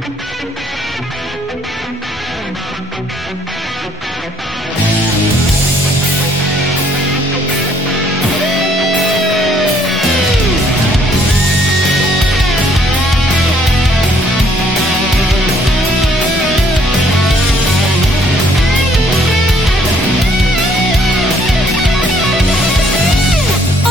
Otra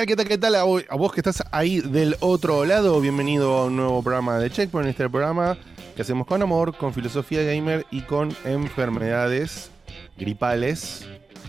tal, qué tal, qué tal? A vos, a vos que estás ahí del otro lado, bienvenido a un nuevo programa de Checkpoint, este programa que hacemos con amor, con filosofía gamer y con enfermedades gripales.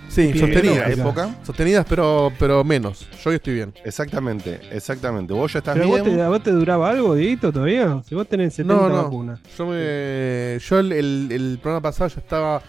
Sí, Bien, sostenidas. en la época. Sostenidas, pero, pero menos. Yo hoy estoy bien. Exactamente, exactamente. ¿Vos ya estás ¿Pero a vos, bien? te, a vos te duraba algo, Dieguito, todavía? Si vos tenés 70 No, no. vacunas. Yo, me, yo el, el- el programa pasado ya estaba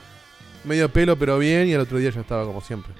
medio pelo, pero bien, y el otro día ya estaba como siempre.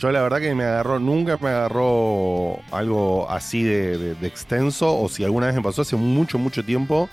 Yo la verdad que me agarró, nunca me agarró algo así de, de- de extenso, o si alguna vez me pasó hace mucho, mucho tiempo,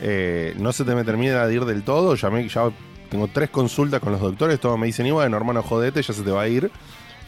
eh, no se te me termina de ir del todo, llamé, ya tengo tres consultas con los doctores, todos me dicen, y bueno, hermano, jodete, ya se te va a ir.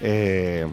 Eh,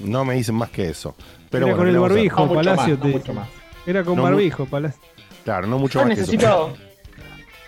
no me dicen más que eso. Pero Era bueno, con ¿qué el barbijo, No mucho Palacio. más, no te- mucho más. Era con No barbijo, Palacio. Claro, no mucho Yo más que eso.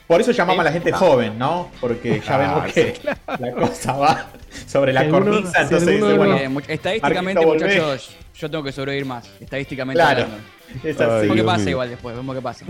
Por eso llamamos a la gente joven, ¿no? Porque ya Ah, vemos que la cosa va sobre la alguno- cornisa. Entonces, dice, bueno, estadísticamente, muchachos, yo tengo que sobrevivir más. Estadísticamente Claro. es así. Vemos qué pasa igual después, vemos qué pasa.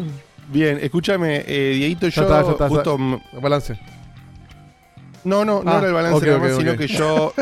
Bien, escúchame, eh, Dieguito, Ya yo está, ya está, justo... Balance. No, no, no Ah, era el balance ok, nada ok, más, ok. sino que yo...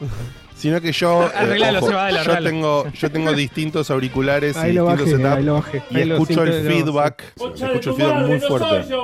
sino que yo... eh, Arreglalo, ojo, yo, tengo, yo tengo distintos auriculares Ahí y lo distintos bajé, setups. ahí lo bajé. Y Ahí escucho el feedback, escucho el feedback muy fuerte.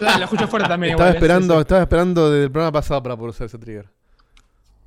La, la escucho fuerte también. Estaba igual, ¿eh? esperando, Sí, estaba esperando desde el programa pasado para poder usar ese trigger.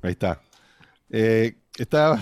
Ahí está. Eh, estaba,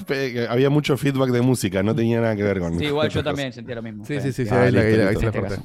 había mucho feedback de música, no tenía nada que ver con Sí, igual yo también sentía lo mismo. Sí, sí, sí, sí, Ah, ahí, la- ahí se este.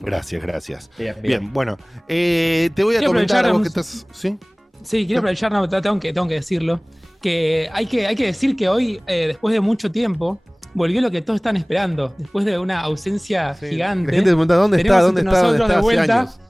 Gracias, gracias. Bien, Bien, bien. bueno, eh, te voy a Quiero comentar a vos aprovechar que estás... ¿Sí? Sí, quiero aprovechar, no, tengo que, tengo que decirlo, que hay que, hay que decir que hoy, eh, después de mucho tiempo, volvió lo que todos están esperando. Después de una ausencia Sí. gigante. La gente pregunta dónde está, dónde está, dónde está de hace vuelta años.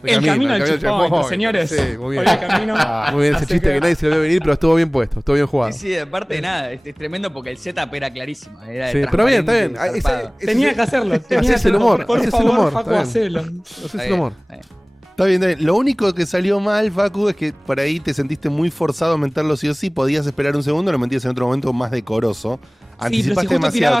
el camino al checkpoint, checkpoint. señores. Sí, muy bien. Hoy el camino. Muy bien, ese chiste que... que- nadie se lo vio venir, pero estuvo bien puesto, estuvo bien jugado. Sí, sí, aparte de nada, es, es tremendo porque el setup era clarísimo. Era Sí, pero bien, está bien. Ah, ese- Tenía que hacerlo. Tenía que el humor, Por favor, humor, Facu, está bien. hacelo. Ese Está es el bien, humor. está bien. Está bien, está bien. Lo único que salió mal, Facu, es que por ahí te sentiste muy forzado a meterlo sí o sí. Podías esperar un segundo, lo metías en otro momento más decoroso. Sí, pero si Anticipaste justo tirabas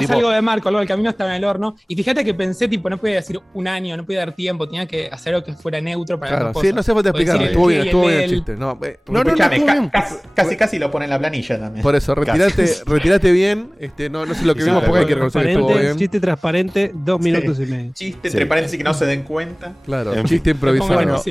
Tipo, algo de marco, algo del camino estaba en el horno. Y fíjate que pensé, tipo, no podía decir un año, no podía dar tiempo, tenía que hacer algo que fuera neutro para Claro, sí, no sé falta Porque explicarlo. sí, Estuvo bien, el estuvo bien el chiste. No, eh, No, no, no, Escuchame, estuvo ca- bien. casi, casi lo pone en la planilla también. Por eso, retirate, retirate bien. Este, no, no sé lo que Sí, vimos porque hay que reconocer que estuvo bien. chiste transparente, dos Sí. minutos y medio. Chiste, Sí. entre paréntesis que no se den cuenta. Claro, En chiste improvisado.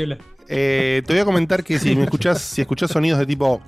eh, te voy a comentar que si me escuchás, si escuchás sonidos de tipo.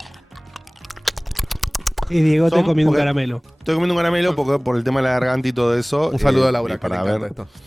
Y Diego te Son- comiendo un caramelo. Estoy comiendo un caramelo porque, por el tema de la garganta y todo eso. Un saludo eh, a Laura, que para le ver. encanta esto.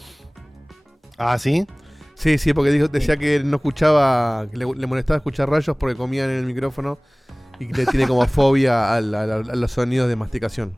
Ah, ¿sí? Sí, sí, porque dijo, decía que no escuchaba, que le, le molestaba escuchar rayos porque comía en el micrófono y que le tiene como fobia al- al- al- a, los sonidos de masticación.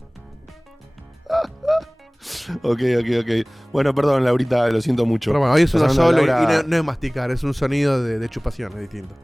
Ok, ok, ok. Bueno, perdón, Laurita, lo siento mucho. Pero bueno, hoy es solo de y- no, no es masticar, es un sonido de, de chupación, es distinto.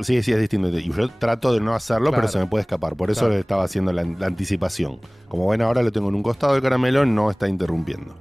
Sí, sí, es distinto. Y yo trato de no hacerlo, Claro. pero se me puede escapar. Por eso Claro. le estaba haciendo la, la anticipación. Como ven, ahora lo tengo en un costado del caramelo, no está interrumpiendo.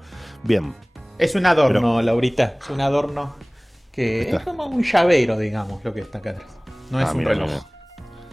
Bien. Es un adorno, Laurita. Es un adorno que Está. es como un llavero, digamos, lo que está acá atrás. No es Ah, un mira, reloj.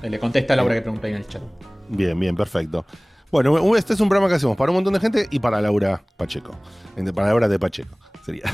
Eh, Le contesta a Laura que pregunta ahí en el chat. Bien, bien, perfecto. Bueno, este es un programa que hacemos para un montón de gente y para Laura Pacheco. Para Laura de Pacheco, sería.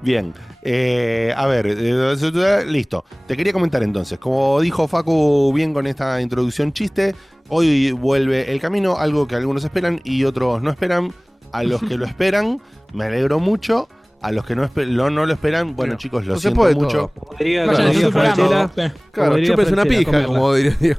Bien. eh, a ver, eh, listo. Te quería comentar entonces. Como dijo Facu bien con esta introducción chiste, hoy vuelve El Camino, algo que algunos esperan y otros no esperan. A los que lo esperan, me alegro mucho. A los que no, lo- no lo esperan, bueno No, chicos, lo no se siento puede mucho. todo. Como diría, Vayan como a diría su programa. Franchella, Eh, Claro, Como diría chúpese una pija, como diría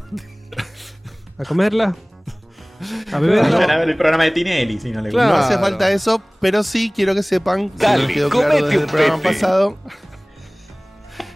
a comerla. A ver el programa de Tinelli si no le Claro. gusta. No hace falta eso, pero sí quiero que sepan, si Dale, quedó claro desde el un programa pasado,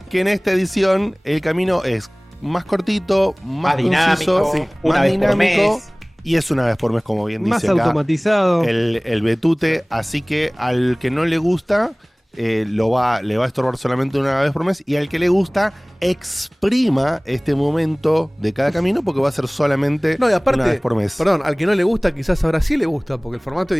que en esta edición el camino es más cortito, más, Más dinámico, conciso, sí, una más vez por dinámico, mes. y es una vez por mes, como bien Más dice acá automatizado. el, el betute, así que al que no le gusta, eh, lo va, le va a estorbar solamente una vez por mes, y al que le gusta, exprima este momento de cada camino, porque va a ser solamente No, y aparte, una vez por mes. perdón, al que no le gusta, quizás ahora sí le gusta, porque el formato es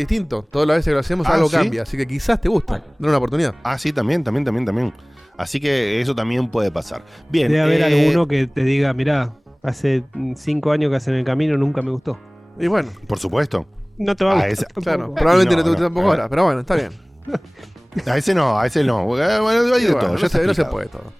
distinto. Todas las veces que lo hacemos, Ah, algo ¿sí? cambia. Así que quizás te gusta. Dale una oportunidad. Ah, sí, también, también, también, también. Así que eso también puede pasar. Bien. Debe haber eh, alguno que te diga, mirá, hace cinco años que hacen el camino, nunca me gustó. Y bueno, Por supuesto. No te va a gustar tampoco. claro, probablemente no, No, te guste no, tampoco ahora, pero bueno, está bien. A ese no, a ese no. Bueno, hay de bueno, todo, no, ya está se, no se puede todo.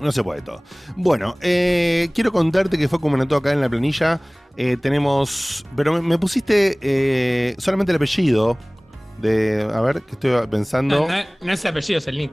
No se puede todo. Bueno, eh, quiero contarte que fue como anotó acá en la planilla. eh, tenemos. Pero me, me pusiste eh, solamente el apellido. De. A ver, que estoy pensando. No, no, no es el apellido, es el nick.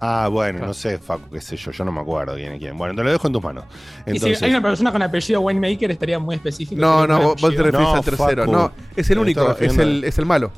Ah, bueno, Claro. no sé, Facu, qué sé yo, yo no me acuerdo quién es quién. Bueno, te lo dejo en tus manos. Y si hay una persona con apellido Winemaker, estaría muy específico. No, no, vos te No, al tercero. Facu. No, es el único, es el, es el malo.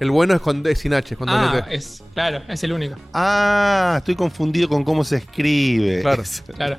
El bueno es con es sin H, es con doble Ah, es, claro, es el único. Ah, estoy confundido con cómo se escribe. Claro. Claro.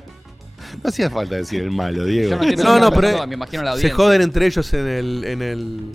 No hacía falta decir el malo, Yo Diego. no No, no, pero me imagino la Se joden entre ellos en el, en el,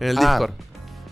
en el Ah. Discord.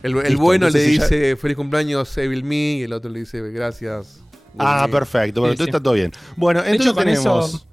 El, el bueno le ya- dice feliz cumpleaños Evil Me y el otro le dice gracias. Ah, Evil Me". perfecto. Bueno, Sí, entonces sí. está todo bien. Bueno, De entonces hecho, con tenemos. eso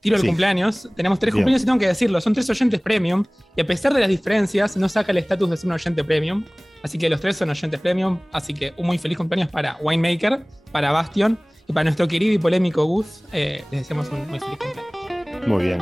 tiro el Sí. cumpleaños. Tenemos tres Bien. cumpleaños y tengo que decirlo. Son tres oyentes premium. Y a pesar de las diferencias, no saca el estatus de ser un oyente premium. Así que los tres son oyentes premium. Así que un muy feliz cumpleaños para Winemaker, para Bastion y para nuestro querido y polémico Gus. Eh, les deseamos un muy feliz cumpleaños. Muy bien.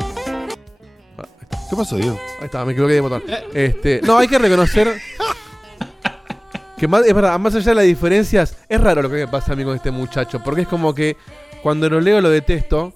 ¿Qué pasó, Diego? Ahí está, me equivoqué de botón. Este, no, hay que reconocer que más, es verdad, más allá de las diferencias, es raro lo que me pasa a mí con este muchacho, porque es como que cuando lo leo lo detesto,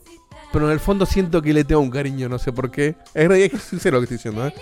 pero en el fondo siento que le tengo un cariño, no sé por qué. Es, es sincero lo que estoy diciendo, ¿eh?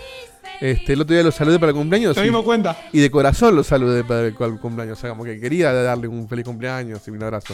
Este, el otro día lo saludé para el cumpleaños y, dimos cuenta. y de corazón lo saludé para el, cumpleaños, o sea, como que quería darle un feliz cumpleaños y un abrazo.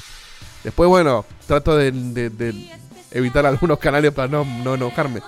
Después, bueno, trato de, de- de evitar algunos canales para no, no enojarme.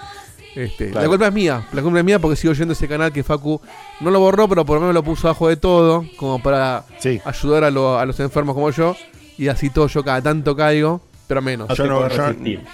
Este, La culpa es mía, la culpa es mía porque sigo oyendo ese canal que Facu no lo borró, pero por lo menos lo puso abajo de todo, como para Sí. ayudar a, lo- a los enfermos como yo, y así todo yo cada tanto caigo, pero menos. No Yo no,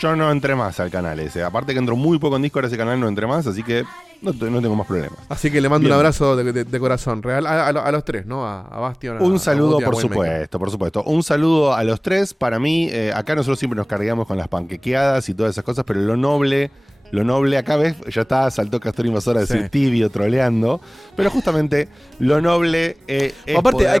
yo, no entré más al canal ese. Aparte que entro muy poco en Discord ese canal, no entré más, así que no, no tengo más problemas. Así que le mando Bien. un abrazo de, de- de corazón real a, a- a los tres, ¿no? A, a Bastion. a- Un a saludo, por supuesto, por supuesto. Un saludo a los tres. Para mí, eh, acá nosotros siempre nos cargamos con las panquequeadas y todas esas cosas, pero lo noble, lo noble acá ves, ya está, saltó Castor Invasor a decir Sí. tibio, troleando. Pero justamente lo noble eh, es. Aparte, hay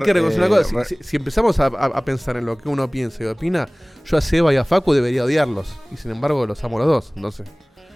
que reconocer eh, una cosa: re- si, si- si empezamos a, pensar en lo que uno piensa y opina, yo a Seba y a Facu debería odiarlos. Y sin embargo, los amo los dos. Entonces,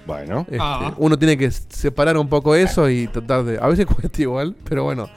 Bueno, este, Ah. uno tiene que separar un poco eso y tratar de. A veces cuesta igual, pero bueno,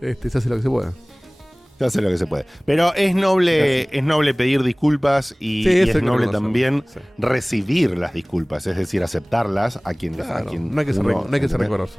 este, se hace lo que se puede. Se hace lo que se puede. Pero es noble, es noble pedir disculpas y, Sí, es noble también Sí. recibir las disculpas, es decir, aceptarlas a quien, a quien no hay que ser, uno- no hay que ser ¿entendés? rencoroso.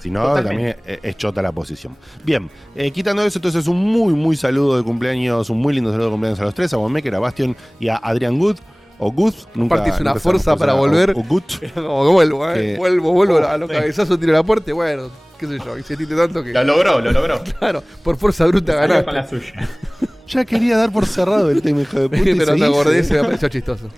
Si no, Totalmente. también es, chota la posición. Bien, eh, quitando eso, entonces un muy, muy saludo de cumpleaños, un muy lindo saludo de cumpleaños a los tres, a Bonmaker, a Bastion y a Adrián Good, o Good, nunca. Aparte hizo una fuerza para volver. llama, O, o Good. Como que vuelvo, ¿eh? Que- Vuelvo, vuelvo a los sí. cabezazos, tiro la puerta y bueno, qué sé yo, insististe tanto que. Lo logró, lo logró. Claro, por fuerza bruta Salió con la ganaste. suya. Ya quería dar por cerrado el tema, hijo de puta. Pero te acordé, eh. se me pareció chistoso.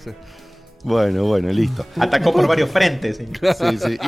sí. Bueno, bueno, listo. Atacó por varios frentes. sí. Sí, sí.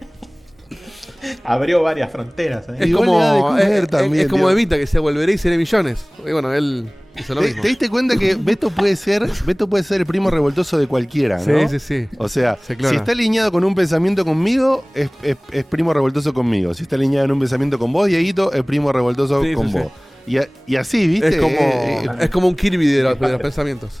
Abrió varias fronteras. ¿eh? Es como, es- es- también, es como. Evita que se volveré y seré millones. Y bueno, él hizo lo ¿Te, mismo. te diste cuenta que Beto puede ser Beto puede ser el primo revoltoso de cualquiera, ¿no? Sí, sí, sí. O sea, Se si está alineado con un pensamiento conmigo, es, es- es primo revoltoso conmigo. Si está alineado en un pensamiento con vos, Dieguito, es primo revoltoso Sí, con sí, sí. vos. Y, a- y así, ¿viste? Es como, Eh, eh, es como un Kirby de los, de los pensamientos.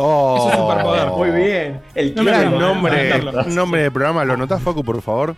Oh, Es un superpoder. Muy bien. El Gran nombre, nombre de programa. ¿Lo notás, Facu, por favor?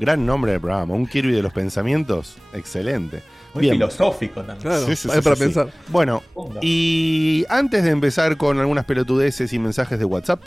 Gran nombre de programa. Un Kirby de los pensamientos. Excelente. Muy Bien. filosófico también. Claro, Sí, sí, sí, para sí, sí. pensar. Bueno, y antes de empezar con algunas pelotudeces y mensajes de WhatsApp,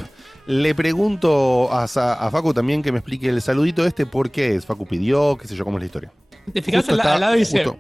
le pregunto a, Sa- a Facu también que me explique el saludito este, por qué es. Facu pidió, qué sé yo, cómo es la historia. Te fijas al, lado dice justo.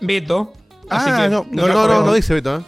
Beto. Ah, que no, No, no, no, dice Beto, ¿eh?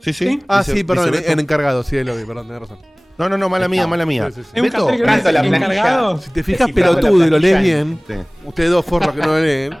Sí, sí. ¿Sí? Ah, dice- sí, perdón, en, encargado, sí, lo vi, perdón, tenés razón. No, no, no, mala mía, mala mía. Sí, sí, sí. Beto, cartel que Tanto la dice planilla. encargado. Si te fijas pelotudo y lo lees bien, sí. ustedes dos forros que no lo leen,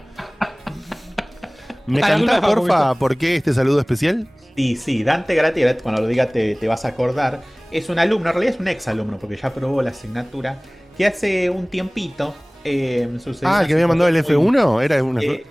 ¿me cantás, porfa, por qué este saludo especial? Sí, sí, Dante Garate, cuando lo diga te, te vas a acordar, es un alumno, en realidad es un ex alumno, porque ya aprobó la asignatura, que hace un tiempito... Eh, sucedió Ah, una el que había mandado el situación muy- F1 era una. Eh,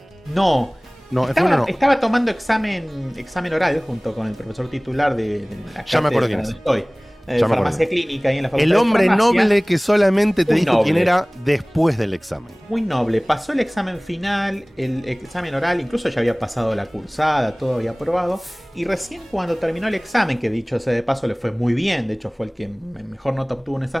no, no, estaba, F1 no. estaba tomando examen, examen oral junto con el profesor titular de, de la Ya me acuerdo cátedra quién es. donde estoy. Eh, farmacia clínica ahí en la facultad El de hombre farmacia. noble que solamente te dijo quién noble. era después del examen. Muy noble. Pasó el examen final, el examen oral, incluso ya había pasado la cursada, todo había aprobado. Y recién cuando terminó el examen, que dicho sea de paso le fue muy bien, de hecho fue el que me- mejor nota obtuvo en esa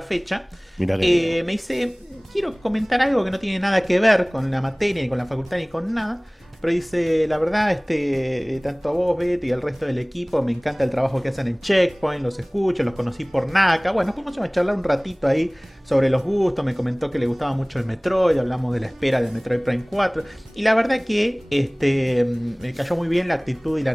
fecha, eh, me dice, quiero comentar algo que no tiene nada que ver con la materia, ni con la facultad, ni con nada. Pero dice, la verdad, este, eh, tanto a vos, Betty, y al resto del equipo, me encanta el trabajo que hacen en Checkpoint, los escucho, los conocí por NACA. Bueno, fuimos a charlar un ratito ahí sobre los gustos, me comentó que le gustaba mucho el Metroid, hablamos de la espera del Metroid Prime 4. Y la verdad que este, mm, me cayó muy bien la actitud y la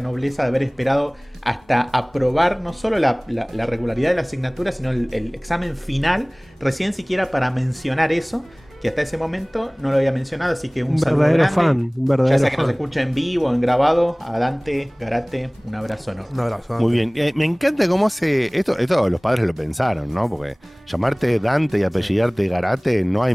nobleza de haber esperado hasta aprobar no solo la, la- la regularidad de la asignatura, sino el examen final, recién siquiera para mencionar eso, que hasta ese momento no lo había mencionado, así que un, Un saludo verdadero grande. fan. Un Ya verdadero sea que nos fan. escucha en vivo o en grabado, a Dante, Garate, un abrazo enorme. Un abrazo. Muy bien. Eh, me encanta cómo hace. Esto, esto los padres lo pensaron, ¿no? Porque llamarte Dante y apellidarte Garate no hay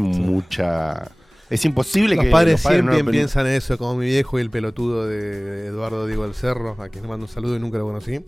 mucha. Es imposible Los que. padres no siempre lo pen- piensan eso, como mi viejo y el pelotudo de Eduardo Diego del Cerro, a quien le mando un saludo y nunca lo conocí,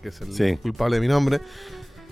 que es el Sí. culpable de mi nombre.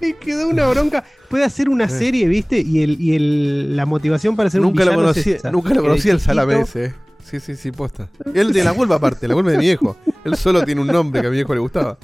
Me quedó una bronca. Puede hacer una Sí. serie, ¿viste? Y, el, y el, la motivación para ser Nunca un lo es conocí, esa. nunca lo de conocí el ese. eh. Sí, sí, sí, posta. Él tiene la culpa aparte, la es de mi viejo. Él solo tiene un nombre que a mi viejo le gustaba.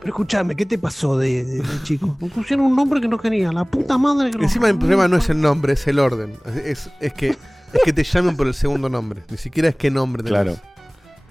Pero escúchame, ¿qué te pasó de, de- de chico? Me pusieron un nombre que no quería. La puta madre que lo- Encima el problema no es el nombre, es el orden. Es, es que, es que te llamen por el segundo nombre. Ni siquiera es qué nombre tenés. Claro.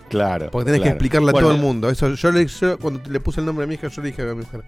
Claro. Porque tenés que explicarle a Bueno, todo el mundo. Eso, yo, le, yo cuando le puse el nombre a mi hija, yo le dije a mi mujer,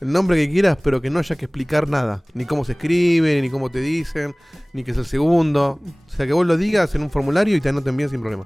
el nombre que quieras, pero que no haya que explicar nada. Ni cómo se escribe, ni cómo te dicen, ni que es el segundo. O sea, que vos lo digas en un formulario y te anoten bien sin problema.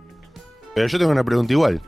Pero yo tengo una pregunta igual.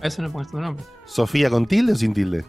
A eso no pongas tu nombre. ¿Sofía con tilde o sin tilde?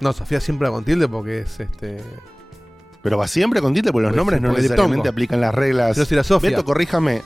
No, Sofía siempre va con tilde porque es este. Pero va siempre con tilde porque los Pues nombres sí, no necesariamente aplican las reglas. Si no será Sofía. Beto, corríjame.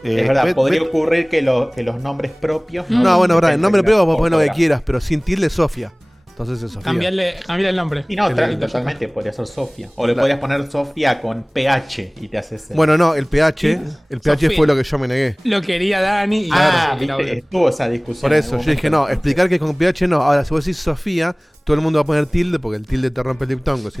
Eh, es verdad, Bet- podría Bet- ocurrir que, lo- que los nombres propios. No, bueno, verdad, el nombre la vos poner lo que quieras, pero sin tilde es Sofía. Entonces es Sofía. Cambiarle, cambiarle el nombre. Y no, El- totalmente, podría ser Sofía. O le La- podrías poner Sofía con PH y te haces. el- Bueno, no, el PH, el PH Sofía. fue lo que yo me negué. Lo quería Dani y ah, viste, estuvo esa discusión. Por eso, yo dije, no, explicar que con PH no. Ahora, si vos decís Sofía, todo el mundo va a poner tilde porque el tilde te rompe el diptongo. Si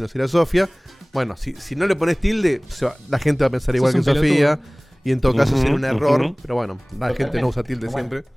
no sería Sofía, bueno, si, si no le pones tilde, va- la gente va a pensar igual que Sofía. Y en todo caso Ujú, sería un error. Pero bueno, la Totalmente. gente no usa tilde Bueno. siempre.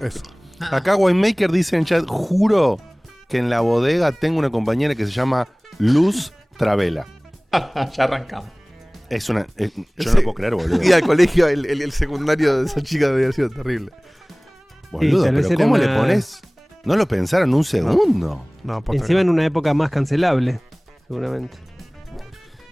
Eso. Acá Winemaker dice en chat, juro que en la bodega tengo una compañera que se llama Luz Travela. ya arrancamos. Es una. es- yo no lo puedo creer, boludo. Ir al colegio, el, el- el secundario de esa chica debe haber sido terrible. Boludo, Sí, pero ¿cómo le pones? No lo pensaron un segundo. No, posta Encima en una época más cancelable, seguramente.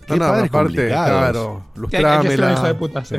No. Qué No, padres aparte, complicados. claro, lustrámela. hijo de puta, sí.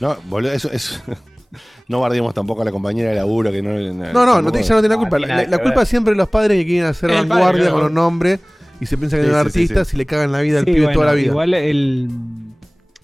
No, boludo, eso es. no guardemos tampoco a la compañera de laburo que no. No, no, no te, ella no tiene la No, culpa. La, la culpa siempre de los padres que quieren hacer El vanguardia con los nombres y se piensan que Sí, son sí, artistas sí. y le cagan la vida al pibe bueno, toda la vida. Igual el.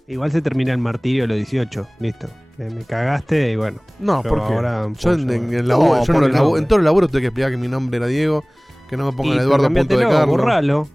Igual se termina el martirio a los 18. Listo. Me, me cagaste y bueno. No, porque ahora yo en, en el laburo, No, yo en, en todos los laburos tuve que explicar que mi nombre era Diego, que no me pongan Y, Eduardo punto de Carlos. borralo.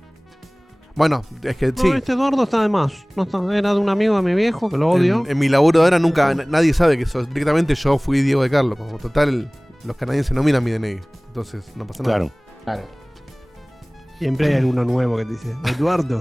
Bueno, es que sí. No, este Eduardo está de más. No está, era de un amigo de mi viejo que lo odio. En, en mi laburo de ahora nunca na- nadie sabe que sos, directamente yo fui Diego de Carlos. Como total, los canadienses no miran mi DNI. Entonces no pasa nada. Claro. Claro. Siempre hay alguno nuevo que te dice: Eduardo.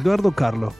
Eduardo Carlos.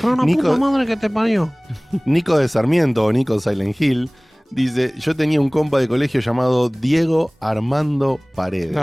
Pero una Nico- puta madre que te parió. Nico de Sarmiento o Nico Silent Hill Dice, yo tenía un compa de colegio llamado Diego Armando Paredes. No.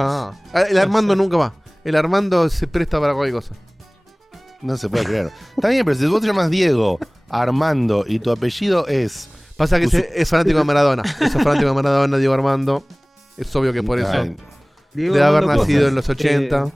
Ah, El Armando nunca va. El Armando se presta para cualquier cosa. No se puede creer. Está bien, pero si vos te llamas Diego Armando y tu apellido es... Pasa que ese- es fanático de Maradona. Es fanático de Maradona, Diego Armando. Es obvio que por eso. Debe haber nacido en los 80.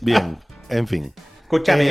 bien, en fin. Escúchame,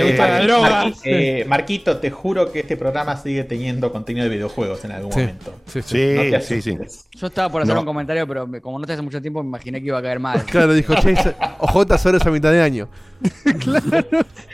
Eh, Mar- Marquito, te juro que este programa sigue teniendo contenido de videojuegos en algún Sí. momento. Sí, sí. Sí, No te sí, sí. asustes. Yo estaba por hacer No. un comentario, pero me- como no te hace mucho tiempo, me imaginé que iba a caer mal. Claro, dijo, che, ojotas horas a mitad de año.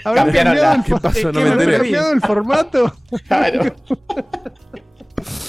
Habrá Cambiaron cambiado la- el ¿Qué pasó? No ¿Qué me enteré. cambiado el formato? Claro.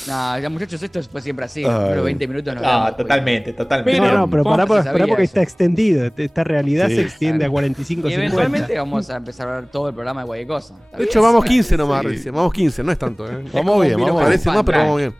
No, ya muchachos, esto fue siempre así. Primeros 20 minutos No, Ah, totalmente, totalmente. Pero- No, no, pero ¿cómo pará, pará porque eso? está extendido. Esta realidad Sí, se extiende claro. a 45 Y 50. eventualmente vamos a empezar a ver todo el programa de cualquier cosa. ¿Está De hecho, vamos 15 nomás, Sí. recién. Vamos 15, no es tanto, ¿eh? Vamos bien, vamos. Parece más, pero vamos bien.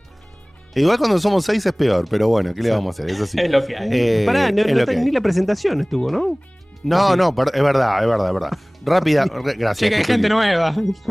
Igual cuando somos seis es peor, pero bueno, ¿qué le vamos a hacer? Eso sí. Es lo que hay. Eh, Pará, no, es no lo está- que hay. ni la presentación estuvo, ¿no? No, no, es verdad, es verdad, es verdad. Rápida, gracias. Que hay gente nueva.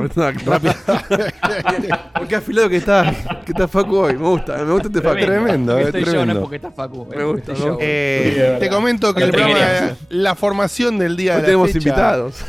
Rápido. Qué afilado que está, que está Facu hoy. Me gusta, me gusta este Facu. Tremendo, Porque eh, estoy yo, no es tremendo. porque está Facu. Me gusta, Estoy yo. ¿no? Eh, Sí, es verdad. te comento que el te programa, la formación del día Hoy de la tenemos fecha invitados.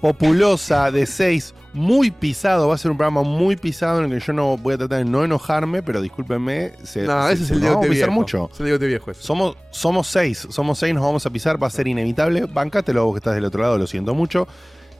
populosa de 6, muy pisado, va a ser un programa muy pisado en el que yo no voy a tratar de no enojarme, pero discúlpenme, se, No, se- ese es se el nos vamos a pisar viejo. mucho. Es el Diego viejo ese. Somos, somos seis, somos seis, nos vamos a pisar, va a ser inevitable. Bancátelo vos que estás del otro lado, lo siento mucho.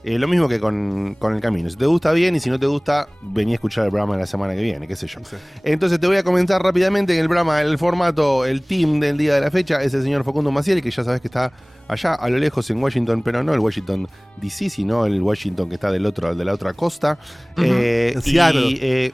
Eh, lo mismo que con, con el camino. Si te gusta bien y si no te gusta, vení a escuchar el programa de la semana que viene, qué sé yo. Sí. Entonces te voy a comentar rápidamente en el programa, el formato, el team del día de la fecha es el señor Facundo Maciel, que ya sabes que está allá a lo lejos en Washington, pero no el Washington DC, sino el Washington que está del otro, de la otra costa. Ujú. Eh, En Seattle. y, eh,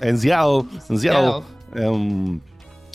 en Seattle. En Seattle. Um,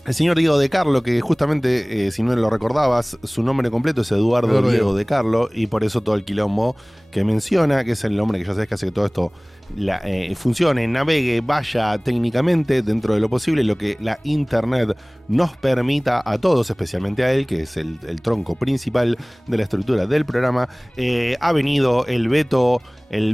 el señor Diego De Carlo, que justamente, eh, si no lo recordabas, su nombre completo es Eduardo Diego Diego. De Carlo, y por eso todo el quilombo que menciona, que es el nombre que ya sabes que hace que todo esto la, eh, funcione, navegue, vaya técnicamente dentro de lo posible, lo que la internet nos permita a todos, especialmente a él, que es el, el tronco principal de la estructura del programa. Eh, ha venido el veto, el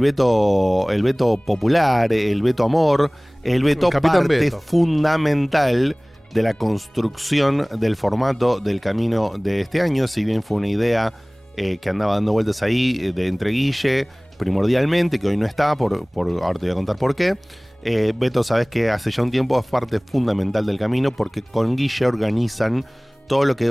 veto, el veto popular, el veto amor, el veto El parte Veto. fundamental de la construcción del formato del camino de este año, si bien fue una idea eh, que andaba dando vueltas ahí eh, de entre Guille, primordialmente, que hoy no está, por, por, ahora te voy a contar por qué. Eh, Beto, sabes que hace ya un tiempo es parte fundamental del camino porque con Guille organizan todo lo que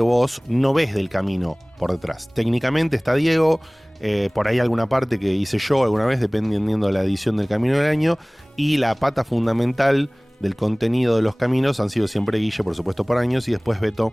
vos no ves del camino por detrás. Técnicamente está Diego, eh, por ahí alguna parte que hice yo alguna vez, dependiendo de la edición del camino del año, y la pata fundamental del contenido de los caminos han sido siempre Guille, por supuesto, por años, y después Beto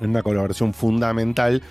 en una colaboración fundamental.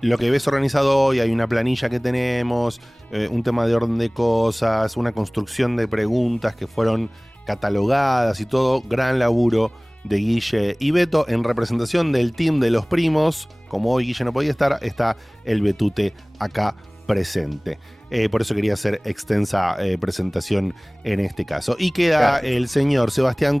Lo que ves organizado hoy, hay una planilla que tenemos, eh, un tema de orden de cosas, una construcción de preguntas que fueron catalogadas y todo, gran laburo de Guille y Beto en representación del team de los primos. Como hoy Guille no podía estar, está el Betute acá presente. Eh, por eso quería hacer extensa eh, presentación en este caso. Y queda el señor Sebastián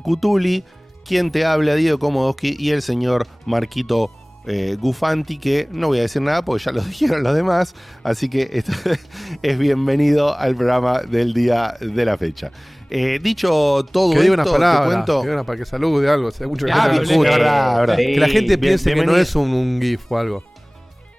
Cutuli, quien te habla, Diego Komodowski, y el señor Marquito eh, Gufanti, que no voy a decir nada porque ya lo dijeron los demás, así que esto es bienvenido al programa del día de la fecha. Eh, dicho todo Que diga esto, unas palabras. te cuento... Que diga una para que salude algo. Mucho que Ah, gente que. Sí. La gente Bien- piense que no es un, un GIF o algo.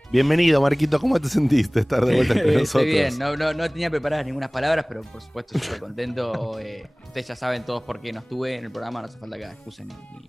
Bienvenido, Marquito. ¿Cómo te sentiste estar de vuelta entre nosotros? Estoy bien, no, no, no tenía preparadas ninguna palabras, pero por supuesto súper contento. eh, ustedes ya saben todos por qué no estuve en el programa, no hace falta que excusen ni, ni-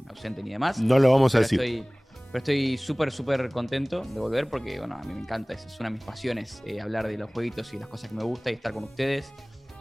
ni ausente ni demás. No lo vamos a decir. estoy, pero estoy súper, súper contento de volver porque, bueno, a mí me encanta, es, es una de mis pasiones, eh, hablar de los jueguitos y las cosas que me gusta y estar con ustedes.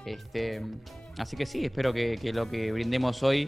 Este, así que sí, espero que, que lo que brindemos hoy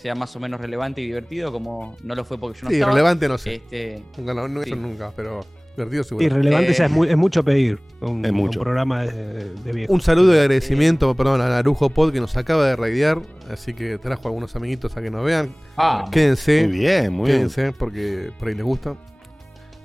sea más o menos relevante y divertido, como no lo fue porque yo no Sí, estaba. relevante no sé. Este, Nunca, no, no, eso sí. nunca, pero divertido seguro. Irrelevante Eh, ya es, mu- es mucho pedir. Un, es mucho. un programa de, de viejo. Un saludo y agradecimiento, perdón, a Narujo Pod que nos acaba de raidear, así que trajo a algunos amiguitos a que nos vean. Ah, Quédense, Muy bien, muy bien. quédense porque por ahí les gusta.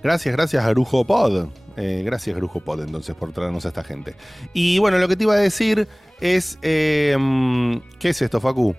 Gracias, gracias Arujo Pod. Eh, gracias Arujo Pod entonces por traernos a esta gente. Y bueno, lo que te iba a decir es... eh, mm, ¿Qué es esto, Facu?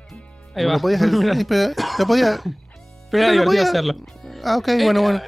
Ahí ¿Lo podías- eh, pero- ¿Lo podía? Pero era Pero divertido voy a- hacerlo. Ah, ok, bueno, bueno.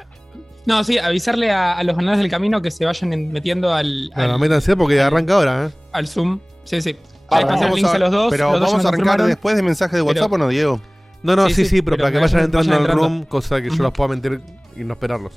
No, sí, avisarle a, a los ganadores del camino que se vayan en- metiendo al, Bueno, al, métanse porque arranca ahora, ¿eh? al Zoom. Sí, sí. Ah, Vamos link a- a los dos. pero los dos vamos a arrancar después de mensaje de WhatsApp Pero- o no, Diego. No, no, Sí, sí, pero, pero para que vayan entrando al entrando. room, cosa que yo los pueda meter y no esperarlos.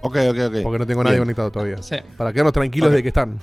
Ok, ok, ok. Porque no tengo nadie Bien. conectado todavía. Sí. Para quedarnos tranquilos de que están.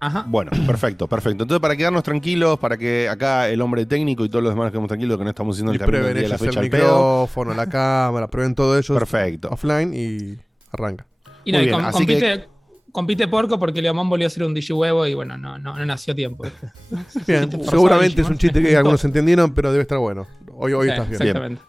Ajá. Bueno, perfecto, perfecto. Entonces, para quedarnos tranquilos, para que acá el hombre técnico y todos los demás nos quedemos tranquilos, que no estamos haciendo Y el camino prueben de la fecha el al pedo. micrófono, la cámara, prueben todo eso Perfecto. offline y arranca. Y no, Muy y bien, com- así compite, compite porco porque Leomón volvió a ser un DJ huevo y bueno, no, no, no nació a tiempo. Bien, seguramente es un chiste que algunos entendieron, pero debe estar bueno. Hoy, hoy Sí, estás bien. Exactamente.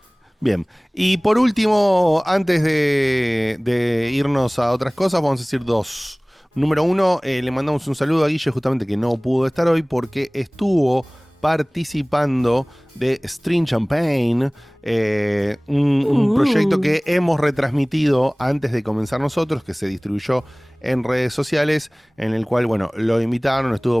Bien. Y por último, antes de, de irnos a otras cosas, vamos a decir dos. Número uno, eh, le mandamos un saludo a Guille, justamente que no pudo estar hoy porque estuvo participando de String Champagne, eh, un, un Uh. proyecto que hemos retransmitido antes de comenzar nosotros, que se distribuyó en redes sociales, en el cual, bueno, lo invitaron, estuvo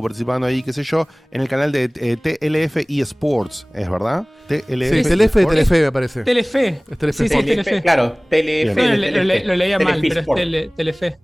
participando ahí, qué sé yo, en el canal de eh, TLF eSports, ¿es verdad? TLF Sí, Telefe, eSports. Telefe me parece. Telefe. Es Telefe. Sí, sí, Telefe. Claro, Telefe. De lo, lo- Telefe. lo leía mal, pero es Telefe.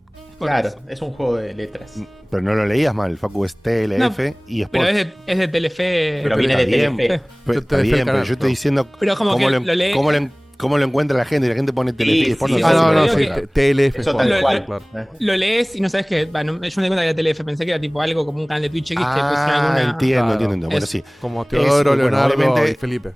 Por Claro, eso. es un juego de letras. Pero no lo leías mal, Facu, es TLF y Sports. Pero es de, es de Telefe. Pero viene de bien. Telefe. Pero Yo está bien, pero yo estoy no. diciendo Pero como cómo, que lo, lo lee- cómo lo- cómo lo encuentra la gente y la gente pone Telefe y Sí, no Ah, no, no, que sí, que- TLF. Eso Sport, tal cual. claro. Eh. Lo lees y no sabes que. bueno, yo me di cuenta que era Telefe. Pensé que era tipo algo como un canal de Twitch X que pusieron Ah, alguna. entiendo, Claro. entiendo, entiendo. Bueno, Es- sí. Como Teodoro, bueno, Leonardo obviamente- y Felipe.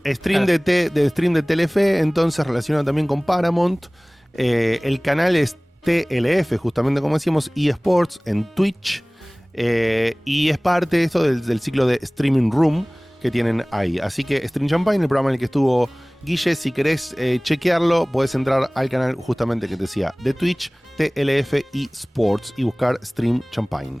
Stream de, T- de stream de Telefe, entonces relacionado también con Paramount. Eh, el canal es TLF, justamente como decíamos, eSports en Twitch. Eh, y es parte de esto del, ciclo de Streaming Room que tienen ahí. Así que Stream Champagne, el programa en el que estuvo Guille, si querés eh, chequearlo, puedes entrar al canal justamente que te decía de Twitch, TLF eSports y buscar Stream Champagne.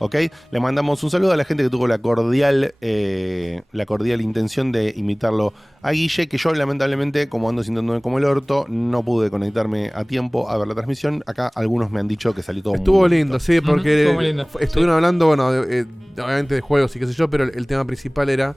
¿Ok? Le mandamos un saludo a la gente que tuvo la cordial, eh, la cordial intención de invitarlo a Guille, que yo lamentablemente, como ando sintiéndome como el orto, no pude conectarme a tiempo a ver la transmisión. Acá algunos me han dicho que salió todo Estuvo muy lindo, sí, porque estuvo muy lindo, fu- estuvieron hablando, bueno, de- eh, obviamente de juegos y qué sé yo, pero el, el tema principal era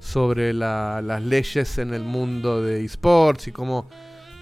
sobre la- las leyes en el mundo de esports y cómo,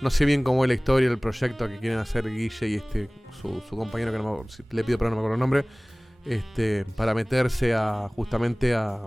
no sé bien cómo es la historia del proyecto que quieren hacer Guille y este su, su compañero, que no me le pido pero no me acuerdo el nombre, este, para meterse a justamente a,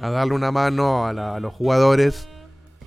a darle una mano a, la- a los jugadores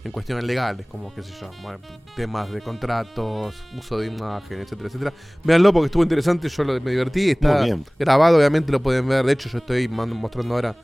en cuestiones legales, como qué sé yo, bueno, temas de contratos, uso de imagen, etcétera, etcétera. Véanlo porque estuvo interesante, yo lo- me divertí, está grabado, obviamente lo pueden ver, de hecho yo estoy mostrando ahora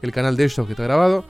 el canal de ellos que está grabado.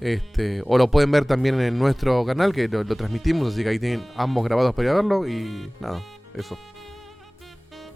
Este, o lo pueden ver también en nuestro canal que lo, lo transmitimos, así que ahí tienen ambos grabados para ir a verlo y nada, eso.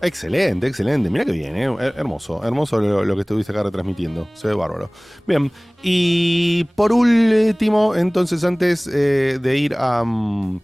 Excelente, excelente. Mira que bien, ¿eh? Her- hermoso, hermoso lo, lo que estuviste acá retransmitiendo. Se ve bárbaro. Bien, y por último, entonces, antes eh, de ir a, mm,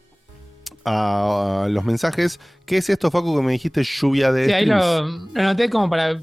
a los mensajes, ¿qué es esto, Facu, que me dijiste lluvia de Sí, ahí lo, lo anoté como para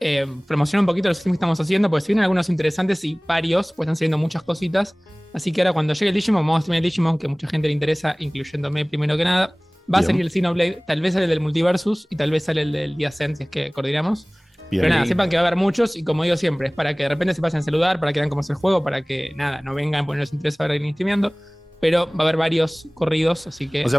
eh, promocionar un poquito los streams que estamos haciendo, porque si vienen algunos interesantes y varios, pues están saliendo muchas cositas. Así que ahora cuando llegue el Digimon, vamos a streamar el Digimon, que mucha gente le interesa, incluyéndome primero que nada. Va a Bien. salir el Xenoblade, tal vez sale el del Multiversus y tal vez sale el del Día Zen, si es que coordinamos. Bien. Pero nada, sepan que va a haber muchos y como digo siempre, es para que de repente se pasen a saludar, para que vean cómo es el juego, para que nada, no vengan porque no les interesa ver alguien streameando. Pero va a haber varios corridos, así que. O sea,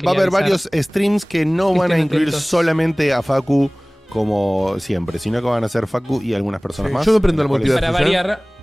va a haber varios streams que no Que van a incluir atentos. solamente a Facu como siempre, sino que van a ser Facu y algunas personas Sí, más. yo me prendo en las cuales- Para multiverso. variar.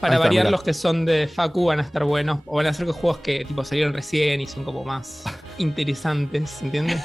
Para está, variar, mirá. los que son de Facu van a estar buenos. O van a ser juegos que tipo salieron recién y son como más interesantes, ¿entiendes?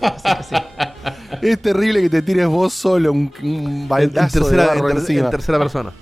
Así que sí. Es terrible que te tires vos solo un, un en baldazo de tercera, barro en ter- encima. en tercera persona.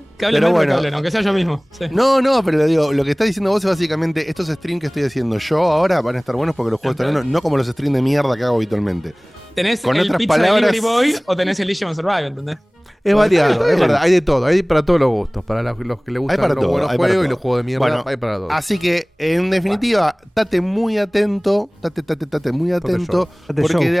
Que Pero bueno. que aunque sea yo mismo. sí. No, no, pero lo digo, lo que está diciendo vos es básicamente estos streams que estoy haciendo yo ahora van a estar buenos porque los juegos están buenos, no como los streams de mierda que hago habitualmente. ¿Tenés Con el otras Pizza palabras- Delivery Boy o tenés el Digimon Survive, ¿entendés? Es variado, es verdad, hay de todo, hay para todos los gustos, para los, los que les gustan para los todo, buenos hay para juegos y los juegos de mierda, Bueno, hay para todo. Así que, en definitiva, tate muy atento, tate, tate, tate muy atento, porque show, de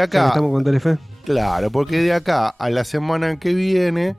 acá, Estamos con Telefe. claro, porque de acá a la semana que viene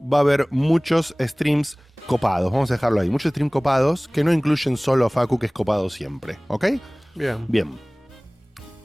va a haber muchos streams copados, vamos a dejarlo ahí, muchos streams copados que no incluyen solo a Facu, que es copado siempre, ¿ok? Bien. Bien.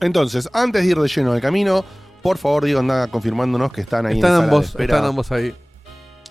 Entonces, antes de ir de lleno al camino, por favor, Diego, anda confirmándonos que están ahí Están en sala de ambos, están ambos ahí.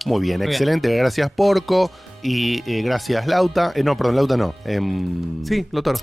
Muy bien, Muy bien. excelente. Gracias, Porco. Y eh, gracias, Lauta. Eh, no, perdón, Lauta no. Em, Sí, Lotaro.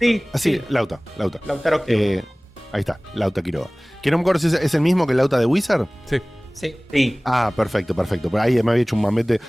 Sí, Ah, sí, Lauta, Lauta. Lautaro Quiroga. Eh, ahí está, Lauta Quiroga. Que no me acuerdo si es, es el mismo que el Lauta de Wizard. Sí. Sí. Sí. Ah, perfecto, perfecto. Por ahí me había hecho un mamete.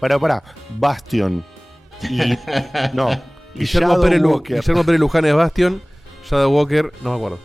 Pará, pará. Bastion. Y. No. Y Guillermo Pérez, Walker. Guillermo Pérez Luján es Bastion. Shadow Walker, no me acuerdo.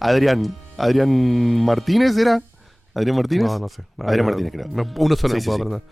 Adrián. Adrián Martínez era. ¿Adrián Martínez? No, no sé. Adrián no, Martínez, creo. Uno solo Sí, puedo sí. aprender.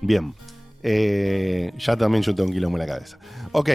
Bien. Eh, ya también yo tengo un quilombo en la cabeza. Ok.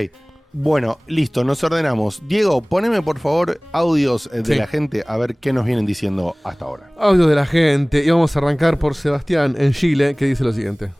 Bueno, listo, nos ordenamos. Diego, poneme por favor audios eh, de Sí. la gente a ver qué nos vienen diciendo hasta ahora. Audio de la gente. Y vamos a arrancar por Sebastián en Chile, que dice lo siguiente.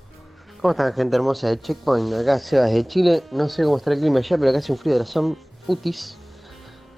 ¿Cómo están gente hermosa de Checkpoint? Acá Sebas de Chile. No sé cómo está el clima allá, pero acá hace un frío de la son putis.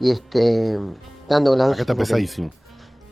Y este. Dando las Acá está pesadísimo.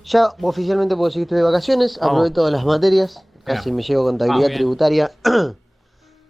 Ya oficialmente puedo decir que estoy de vacaciones. Vamos. Aprobé todas las materias. Casi Bien. me llevo contabilidad Ah, bien. tributaria.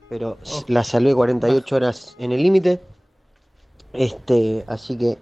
pero la salvé 48 horas en el límite. Este, así que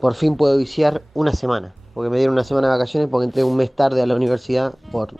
por fin puedo viciar una semana. Porque me dieron una semana de vacaciones porque entré un mes tarde a la universidad por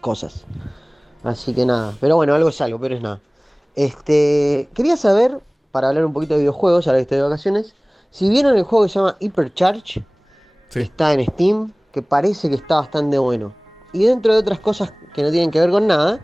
cosas. Así que nada. Pero bueno, algo es algo, pero es nada. Este, quería saber, para hablar un poquito de videojuegos, ahora que estoy de vacaciones, si vieron el juego que se llama Hypercharge, Sí. que está en Steam, que parece que está bastante bueno. Y dentro de otras cosas que no tienen que ver con nada,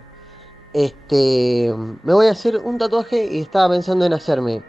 este, me voy a hacer un tatuaje y estaba pensando en hacerme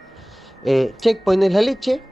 eh, Checkpoint es la leche,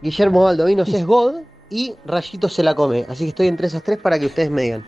Guillermo Baldovinos es God y Rayito se la come. Así que estoy entre esas tres para que ustedes me digan.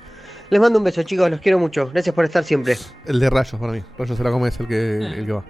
Les mando un beso, chicos, los quiero mucho. Gracias por estar siempre. El de Rayos para mí. Rayos se la come es el que, el que va.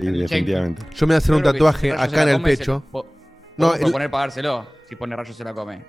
Sí, definitivamente. Yo me voy a hacer un tatuaje si acá en el se- pecho. No, el- proponer pagárselo si pone rayo se la come.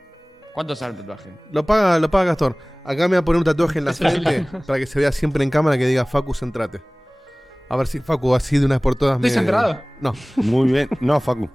¿Cuánto sale el tatuaje? Lo paga, lo paga Gastón. Acá me voy a poner un tatuaje en la frente para que se vea siempre en cámara que diga Facu Centrate. A ver si Facu así de una vez por todas ¿Estoy me. centrado? No. Muy bien. No, Facu.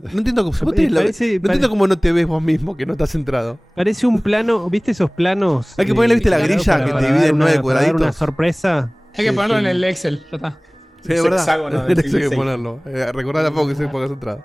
No entiendo cómo, la- no entiendo pare- cómo no te ves vos mismo, que no estás centrado. Parece un plano, ¿viste esos planos? Hay que ponerle, ¿viste, la grilla para- que te divide en nueve para dar una cuadraditos? sorpresa. Hay que Sí, ponerlo sí. en el Excel. Ya está. Sí, verdad. hexágono del Tenés que ponerlo. Eh, recordar a Facu que se ponga centrado.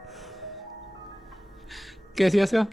¿Qué decías, Seba?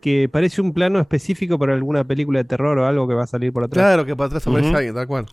Que parece un plano específico para alguna película de terror o algo que va a salir por atrás. Claro que para atrás aparece Ujú. alguien, tal cual.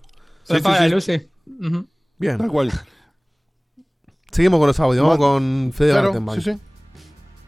Se Sí, apaga sí, la sí. luz, sí. Ujú. Bien. Tal cual. Seguimos con los audios. Vamos con Fede Claro, Bartenbank. sí, sí.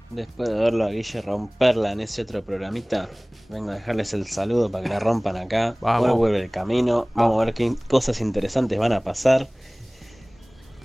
Después de verlo a Guille romperla en ese otro programita, vengo a dejarles el saludo para que la rompan acá. Vamos. Ahora vuelve el camino. Vamos a ver qué cosas interesantes van a pasar.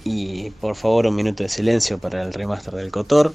Y por favor, un minuto de silencio para el remaster del Cotor.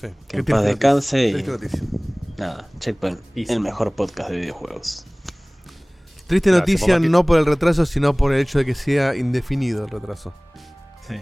Sí. Que en paz triste descanse. noticia. Y Triste noticia. nada, Checkpoint, Peace. el mejor podcast de videojuegos. Triste Gracias, noticia papá, no por el retraso, sino por el hecho de que sea indefinido el retraso. Sí.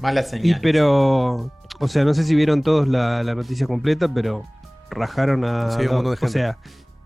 Mala señal. Y pero, o sea, no sé si vieron todos la, la noticia completa, pero rajaron a. Sí, un montón de o sea,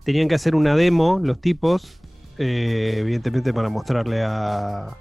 tenían que hacer una demo los tipos, eh, evidentemente para mostrarle a,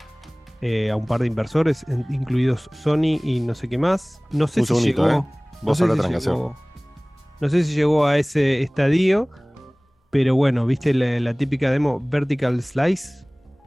eh, a un par de inversores, en- incluidos Sony y no sé qué más. No sé Un si segundito, llegó. ¿eh? no Vos sé habla si llegó- no sé si llegó a ese estadio, pero bueno, viste la, la típica demo Vertical Slice,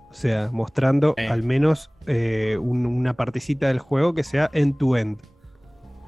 o sea, mostrando Sí. al menos eh, un- una partecita del juego que sea end-to-end.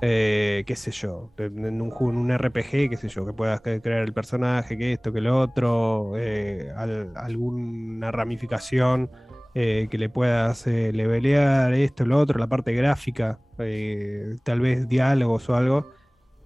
Eh, qué sé yo, en un en un RPG, qué sé yo, que puedas cre- crear el personaje, que esto, que lo otro, eh, al- alguna ramificación eh, que le puedas eh, levelear, esto, lo otro, la parte gráfica, eh, tal vez diálogos o algo,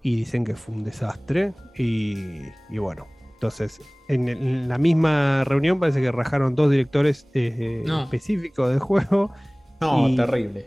y dicen que fue un desastre, y, y bueno, entonces en, la misma reunión parece que rajaron dos directores eh, No. específicos del juego, No, y- terrible.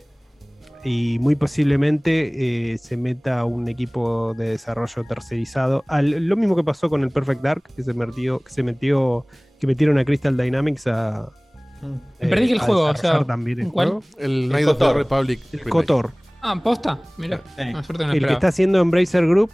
y muy posiblemente eh, se meta un equipo de desarrollo tercerizado. Al- lo mismo que pasó con el Perfect Dark, que se metió, que se metió, que metieron a Crystal Dynamics a. Mm. Me perdí que el juego, o sea, también el ¿cuál? juego. El Night of the Kotor. Republic. El remake. Kotor. Ah, posta. Mira, Sí. no, suerte no El que está haciendo Embracer Group,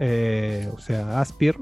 eh, o sea, Aspir,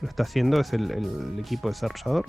lo está haciendo, es el, el equipo desarrollador.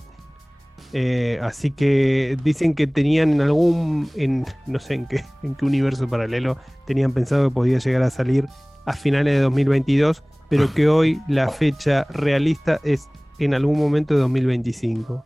Eh, así que dicen que tenían en algún, en, no sé en qué, en qué universo paralelo, tenían pensado que podía llegar a salir a finales de 2022, pero que hoy la fecha realista es en algún momento de 2025.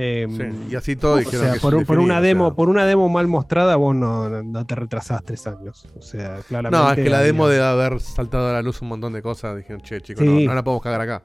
Eh, Sí, y así todo o sea, que por, por una demo, o sea. por una demo mal mostrada, vos no, no te retrasás tres años. O sea, claramente. No, es que la demo debe haber saltado a la luz un montón de cosas. Dijeron, che, chicos, Sí. no, no la podemos cagar acá.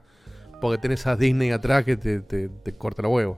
Porque tenés a Disney atrás que te, te, te corta la huevo.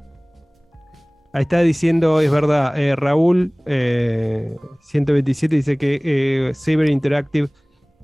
Ahí está diciendo, es verdad, eh, Raúl eh, 127 dice que eh, Saber Interactive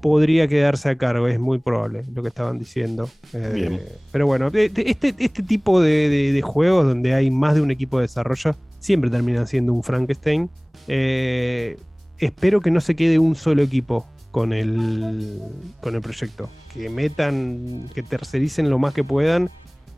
podría quedarse a cargo, es muy probable lo que estaban diciendo. Eh. Pero bueno, este, este tipo de, de- de juegos donde hay más de un equipo de desarrollo siempre terminan siendo un Frankenstein. Eh, espero que no se quede un solo equipo con el, con el proyecto. Que metan, que tercericen lo más que puedan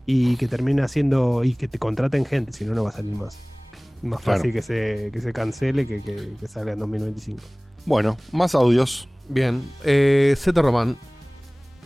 y que terminen haciendo y que te contraten gente, si no, no va a salir más. Más Claro. fácil que se, que se cancele que, que, que salga en 2025. Bueno, más audios. Bien. Eh, Z Román.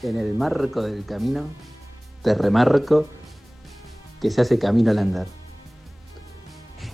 En el marco del camino, te remarco que se hace camino al andar.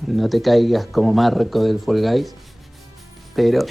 No te caigas como marco del Fall Guys, pero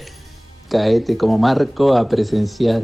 caete como marco a presenciar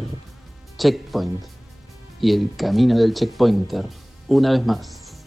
Checkpoint y el camino del checkpointer una vez más.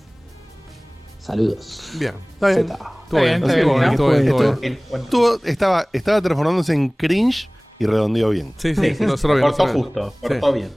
Saludos. Bien. Está bien. Zeta. Bien, bien, bien, bien, estaba transformándose en cringe y redondeó bien. Sí, Sí, sí, sí, nosotros bien, cortó bien. justo, cortó bien.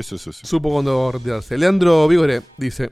Sí, sí, sí. Supo cuando retirarse. Leandro Vigore dice: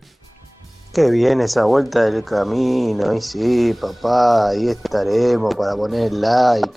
Qué bien esa vuelta del camino, y sí, papá, ahí estaremos para poner like.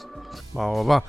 Vamos, va.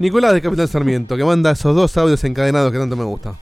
Nicolás de Capitán Sarmiento, que manda esos dos audios encadenados que tanto me gustan.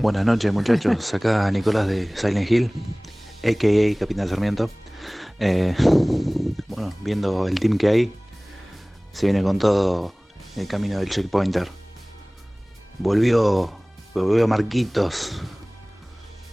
Buenas noches muchachos, acá Nicolás de Silent Hill, a.k.a. Capitán Sarmiento. Eh, bueno, viendo el team que hay, se viene con todo el camino del checkpointer. Volvió, volvió Marquitos.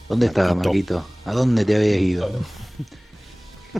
¿Dónde estaba Marquito. ¿A dónde te habías ido?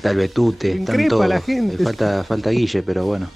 El Betute, están todos. la gente. Falta, falta Guille, pero bueno.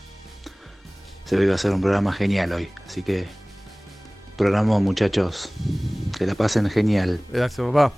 Se ve que va a ser un programa genial hoy. Así que programó muchachos. Que la pasen genial. Gracias, papá.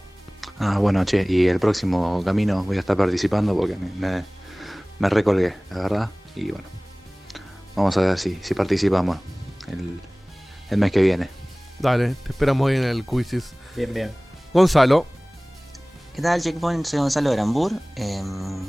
Ah, bueno, che, y el próximo camino voy a estar participando porque me, me, me recolgué, la verdad. Y bueno, vamos a ver si, si participamos el, el mes que viene. Dale, te esperamos hoy en el quizzes. Bien, bien. Gonzalo. ¿Qué tal, Checkpoint? Soy Gonzalo Grambur. Em,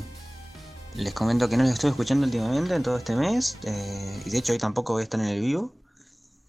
les comento que no los estuve escuchando últimamente en todo este mes. eh, y de hecho, hoy tampoco voy a estar en el vivo.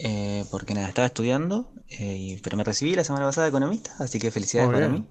eh, porque nada, estaba estudiando. eh, y- pero me recibí la semana pasada de economista. Así que felicidades para mí.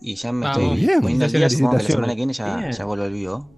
Y ya me Vamos. estoy Bien. poniendo al día. Supongo que la semana que viene ya, ya vuelvo al vivo.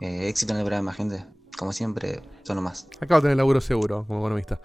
Eh, éxito en el programa, gente. Como siempre, son lo más. Acabo de tener laburo seguro como economista.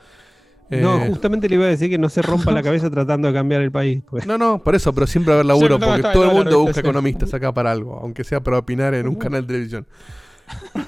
No, Eh, justamente le iba a decir que no se rompa la cabeza tratando de cambiar el país. pues. No, no, por eso, pero siempre va a haber laburo, porque todo el mundo busca sí. economistas acá para algo, aunque sea para opinar en un canal de televisión.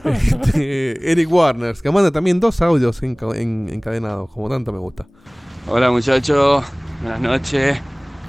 Este, Eric Warners, que manda también dos audios en- encadenados, como tanto me gusta. Hola muchachos, buenas noches.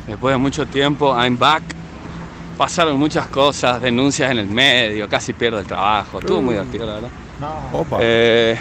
Después de mucho tiempo, I'm back. Pasaron muchas cosas, denuncias en el medio, casi pierdo el trabajo. Estuvo muy divertido, la verdad. Eh,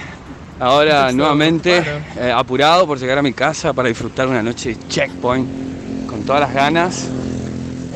ahora nuevamente eh, apurado por llegar a mi casa para disfrutar una noche de checkpoint con todas las ganas.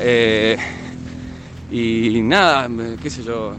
Eh, y nada, qué sé yo,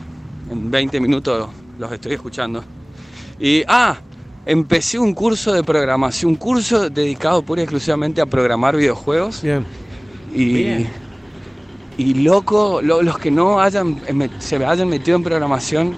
en 20 minutos los estoy escuchando. Y, ah, empecé un curso de programación, un curso dedicado pura y exclusivamente a programar videojuegos. Bien. Y, Bien. y loco, lo- los que no hayan, me- se hayan metido en programación,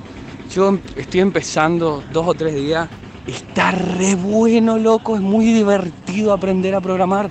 yo em- estoy empezando dos o tres días. Está re bueno, loco, es muy divertido aprender a programar.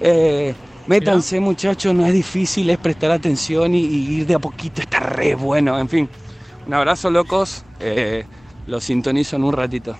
Eh, métanse, muchachos, no es difícil, es prestar atención y, y ir de a poquito, está re bueno. En fin, un abrazo, locos. Eh, los sintonizo en un ratito.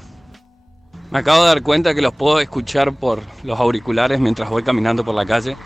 Me acabo de dar cuenta que los puedo escuchar por los auriculares mientras voy caminando por la calle.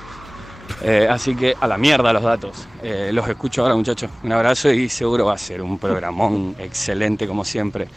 Eh, así que a la mierda los datos. Eh, los escucho ahora, muchachos. Un abrazo y seguro va a ser un programón excelente como siempre.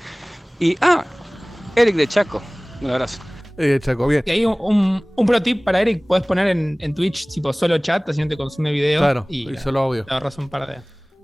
Y, ah, Eric de Chaco. Un abrazo. Eh, Chaco, bien. Y ahí un, un, un pro tip para Eric, puedes poner en, en Twitch tipo solo chat, así no te consume video. Claro, y y solo audio. te ahorras un par de,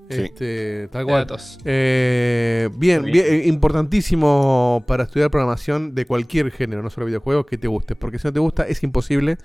Sí. Este, tal de cual. datos. Eh, bien, bien, eh, importantísimo para estudiar programación de cualquier género, no solo videojuegos, que te guste. Porque si no te gusta es imposible,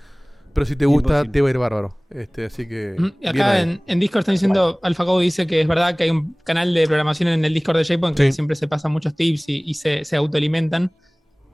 pero si te gusta Imposible. te va a ir bárbaro. Este, así que... Mm, y acá en, en Discord están diciendo, AlphaGo dice que es verdad que hay un canal de programación en el Discord de Shapepoint que Sí. siempre se pasan muchos tips y, y se, se autoalimentan.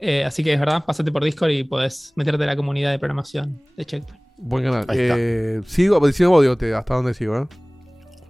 Eh, así que es verdad, pásate por Discord y podés meterte en la comunidad de programación de Checkpoint. Buen canal. Eh, sigo, sigo audio, te- hasta dónde sigo, ¿eh?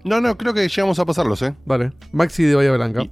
No, no, creo que llegamos a pasarlos, ¿eh? Vale. Maxi de Bahía Blanca. Y-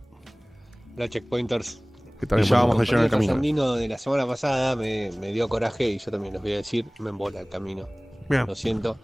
Hola checkpointers. Que también vamos lleno en el camino. Sandino de la semana pasada me, me dio coraje y yo también los voy a decir, me embola el camino. Bien. Lo siento.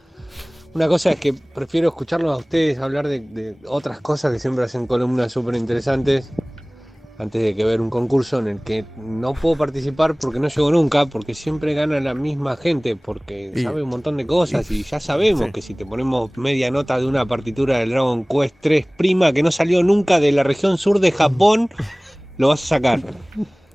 Una cosa es que prefiero escucharlos a ustedes hablar de, de otras cosas que siempre hacen columnas súper interesantes. antes de que ver un concurso en el que no puedo participar porque no llego nunca, porque siempre gana la misma gente, porque Y- sabe un montón de cosas y ya sabemos Sí. que si te ponemos media nota de una partitura del Dragon Quest 3 prima que no salió nunca de la región sur de Japón, lo vas a sacar.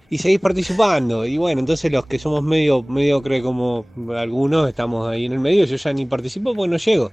Y seguís participando. Y bueno, entonces los que somos medio mediocre como algunos, estamos ahí en el medio, yo ya ni participo porque no llego.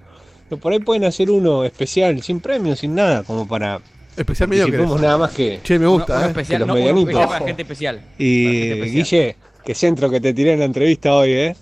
Pero por ahí pueden hacer uno especial, sin premio, sin nada, como para... Especial mediocre. participemos nada más que... Che, me gusta, Uno- uno ¿eh? especial, que los no, uno medianitos. especial para gente especial. Y gente especial. Guille, que centro que te tiré en la entrevista hoy, ¿eh?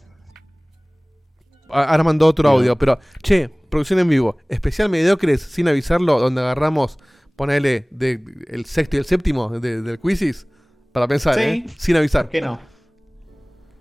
A- Ahora mandó otro audio, pero, che, producción en vivo. Especial mediocres, sin avisarlo, donde agarramos, ponele, de, el sexto y el séptimo de- del quizzes, para pensar, Sí. ¿eh? Sin avisar. ¿Por qué no?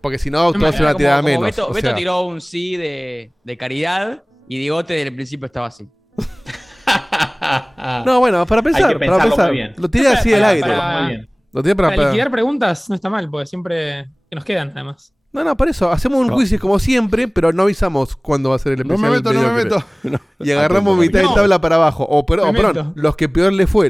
Porque si no, todos se van a tirar menos. Beto, o Beto sea, tiró un sí de, de caridad y Digote desde el principio estaba así. No, bueno, para pensar, Hay que para pensarlo pensar. muy bien. Lo tiré así Para- aire. para- bien. Lo tiré para, Para para- liquidar preguntas no está mal, porque siempre que nos quedan, además. No, no, por eso. Hacemos un No. quiz como siempre, pero no avisamos cuándo va a ser el No especial. me meto, no me mediocre. meto. Y agarramos Atento, mitad de No. tabla para abajo. O, pero, Me o, perdón, meto. los que peor le fue,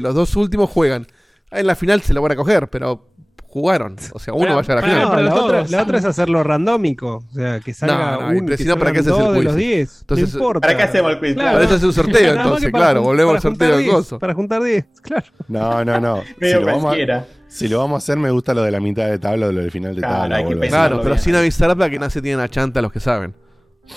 los dos últimos juegan. En la final se lo van a coger, pero jugaron. O sea, uno Pará, va a llegar a la pará, final. No, pero la, otra, la otra es hacerlo randómico. O sea, que salga No, no, un, pero que si no, ¿para qué haces el de quiz? los 10. Entonces, no importa. ¿Para qué hacemos el quiz? Claro. Para eso es un sorteo, entonces, claro, volvemos al sorteo 10, coso. Para juntar 10, claro. No, no, no. Si Medio lo, vamos cualquiera. a, si lo vamos a hacer, me gusta lo de la mitad de tabla o lo del final de Claro, tabla. hay que Claro, pero bien. sin avisar para que no se tienen a chanta los que saben.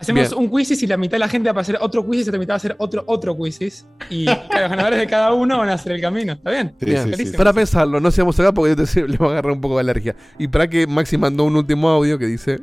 Hacemos Bien. un quizzes y la mitad de la gente va a hacer otro quizzes y la mitad va a hacer otro otro quizzes. Y claro, los ganadores de cada uno van a hacer el camino. ¿Está bien? Sí, Bien, sí, sí. Para pensarlo, no seamos acá porque yo te- le va a agarrar un poco de alergia. Y para que Maxi mandó un último audio que dice.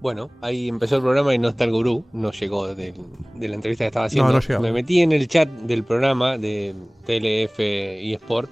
Bueno, ahí empezó el programa y no está el gurú, no llegó de, de la entrevista que estaba haciendo. No, no llegó. Me metí en el chat del programa de TLF y Sport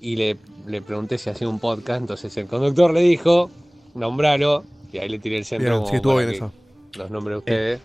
y le, le pregunté si hacía un podcast, entonces el conductor le dijo, nombralo, y ahí le tiré el centro Bien, como sí, estuvo bien que eso. Los nombre de ustedes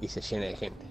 y se llene de gente.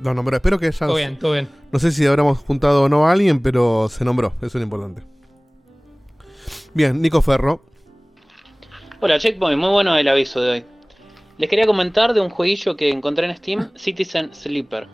Lo nombró. Espero que ya. Todo bien, todo bien. No sé si habremos juntado o no a alguien, pero se nombró. Eso es lo importante. Bien, Nico Ferro. Hola Checkpoint, muy bueno el aviso de hoy. Les quería comentar de un jueguillo que encontré en Steam, Citizen Sleeper.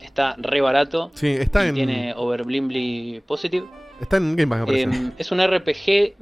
Está re barato. Sí, está y en- Tiene Overblimbly Positive. Está en Game Pass, me parece. Eh, es un RPG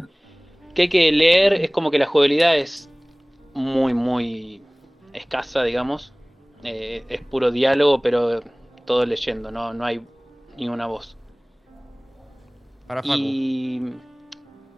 que hay que leer, es como que la jugabilidad es muy, muy escasa, digamos. Eh, es puro diálogo, pero todo leyendo, no, no hay ni una voz. Para Facu. Y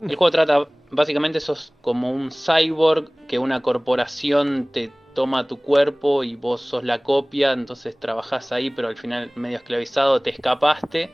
el juego trata, básicamente sos como un cyborg que una corporación te toma tu cuerpo y vos sos la copia, entonces trabajás ahí, pero al final medio esclavizado, te escapaste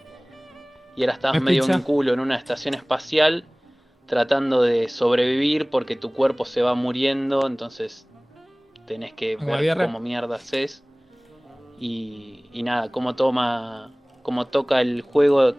y ahora estás ¿Es medio pizza? un culo en una estación espacial tratando de sobrevivir porque tu cuerpo se va muriendo, entonces tenés que Como ver cómo mierda haces y, y nada, cómo toma, cómo toca el juego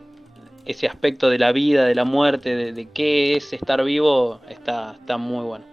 ese aspecto de la vida, de la muerte, de, de qué es estar vivo, está, está muy bueno.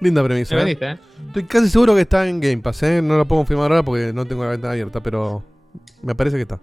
Linda premisa. ¿eh? ¿eh? Estoy casi seguro que está en Game Pass, ¿eh? No lo puedo confirmar ahora porque no tengo la ventana abierta, pero me parece que está.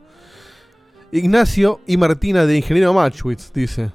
Ignacio y Martina de Ingeniero Matchwitz, dice.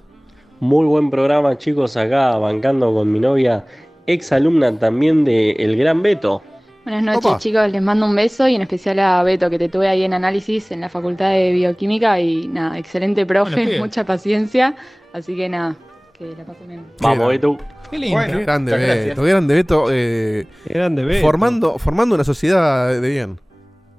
Muy buen programa, chicos, acá bancando con mi novia, ex alumna también de El Gran Beto. Buenas noches Opa. chicos, les mando un beso y en especial a Beto que te tuve ahí en análisis en la Facultad de Bioquímica y nada, excelente profe, mucha paciencia, así que nada, que la pasen bien. Vamos, Beto. Qué lindo. Qué grande Beto, grande Beto. eh, grande Beto. Formando, formando una sociedad de bien.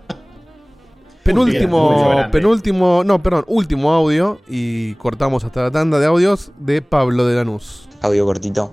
Penúltimo, penúltimo, no, perdón, último audio y cortamos hasta la tanda de audios de Pablo de Lanús. Audio cortito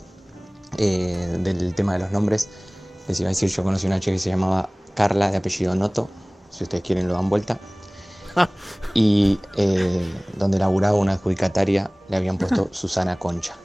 eh, del tema de los nombres. Les iba a decir, yo conocí una chica que se llamaba Carla, de apellido Noto. Si ustedes quieren, lo dan vuelta. y eh, donde laburaba una adjudicataria, le habían puesto Susana Concha.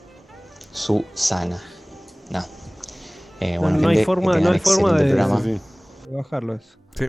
Susana. No. Eh, No, bueno, no hay forma, no hay forma de, de bajarlo eso. Sí.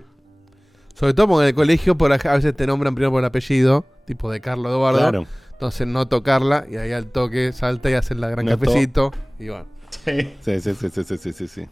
Sobre todo porque en el colegio por a veces te nombran primero por el apellido, tipo de Carlos Eduardo. Claro. Entonces no tocarla y ahí al toque salta y hace la gran Noto. cafecito. Y bueno. Sí, sí, sí, sí, sí, sí, sí, sí.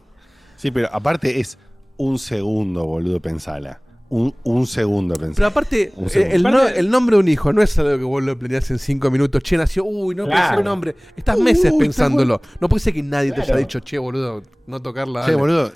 Sí, pero aparte es un segundo, boludo, pensala. Un, un segundo, pensala. Pero aparte, eh, el, no- el nombre de un hijo no es algo que vos lo planeás en cinco minutos. Che, nació, uy, no pensé Claro. un nombre. Estás meses está pensándolo. No puede ser que nadie te haya dicho, che, boludo, no tocarla. Che, dale". boludo,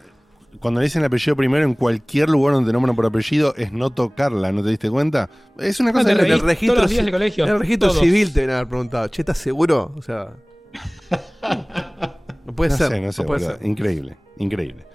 cuando le dicen el apellido primero en cualquier lugar donde te nombran por apellido es no tocarla, ¿no te diste cuenta? Es una cosa te que- el registro, todos los días ci- del colegio, en el registro todos. civil te deben haber preguntado, che, ¿estás seguro? O sea. No puede no ser. sé, no sé, puede ser. Increíble, increíble.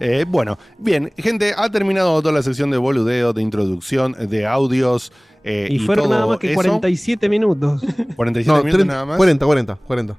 Eh, bueno, bien, gente, ha terminado toda la sección de boludeo, de introducción, de audios. eh, Y fueron todo nada más que eso. 47 minutos. 47 No, minutos 30, nada más. 40, 40, 40.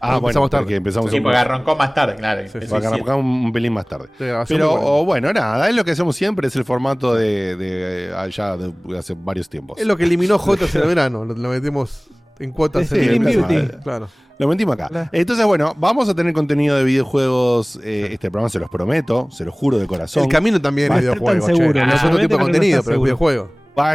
Ah, bueno, empezamos tarde. porque empezamos Sí, un porque arrancó más tarde, claro. Sí, porque siete. arrancamos un, pelín más tarde. Sí, Pero 40. o bueno, nada, es lo que hacemos siempre, es el formato de, de allá de hace varios tiempos. Es lo que eliminó Jotas en el verano. Lo, lo metemos en cuotas Sí, en el. Beauty. Claro. Lo metimos acá. Entonces, bueno, vamos a tener contenido de videojuegos. eh, este programa se los prometo, se los juro de corazón. El camino también es a estar videojuego. tan che. seguro, No es otro tipo de no contenido, pero es seguro. Va a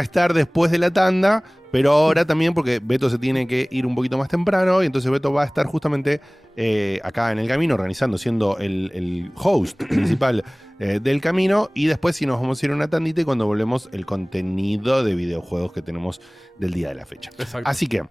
estar después de la tanda, pero ahora también porque Beto se tiene que ir un poquito más temprano y entonces Beto va a estar justamente eh, acá en el camino organizando, siendo el, el host principal eh, del camino y después si nos vamos a ir a una tandita y cuando volvemos el contenido de videojuegos que tenemos del día de la fecha. Exacto. Así que...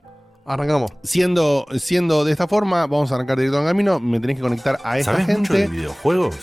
Arrancamos. Siendo, siendo de esta forma, vamos a arrancar directo al camino. Me tenés que conectar a esta ¿Sabes mucho de gente. videojuegos?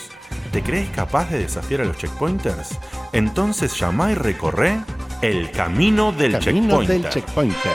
¿Te crees capaz de desafiar a los checkpointers? Entonces llama y recorre el camino del Camino checkpointer. del checkpointer.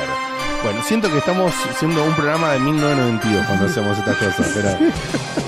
Bueno, siento que estamos siendo un programa de 1992 cuando hacemos estas cosas, pero. Sí.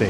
Sí.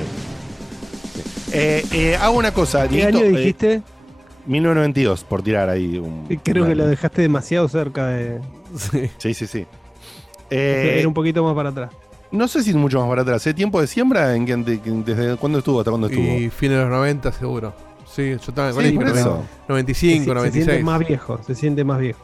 Eh, eh, hago una cosa, ¿Qué año eh, dijiste? 1992, por tirar ahí un. Creo que lo dejaste demasiado cerca de. Sí, sí, sí. Eh, Era un poquito más para atrás. No sé si es mucho más barato. ¿Hace tiempo de siembra? ¿En de- ¿Desde cuándo estuvo? ¿Hasta cuándo estuvo? Y fines de los 90, seguro. Sí, yo estaba en el Sí, colegio, por pero eso. 95, se, se 96. siente más viejo, se siente más viejo.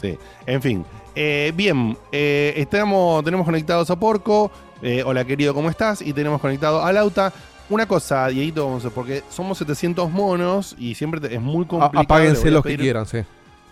Sí, en fin. Eh, bien, eh, estamos, tenemos conectados a Porco. Eh, hola querido, ¿cómo estás? Y tenemos conectado a Lauta. Una cosa, Dieguito, vamos a- porque somos 700 monos y siempre te- es muy complicado. A- apáguense los que quieran, sí.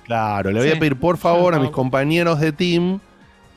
Claro, le voy a pedir por favor a mis compañeros de team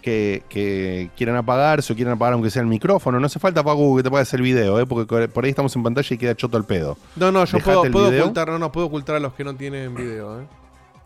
que, que quieran apagarse o quieran apagar aunque sea el micrófono. No hace falta, Paco, que te apagues el video, ¿eh? porque por ahí estamos en pantalla y queda choto el pedo. No, no, yo Dejate puedo, ocultar, no, no, puedo ocultar a los que no tienen video, ¿eh?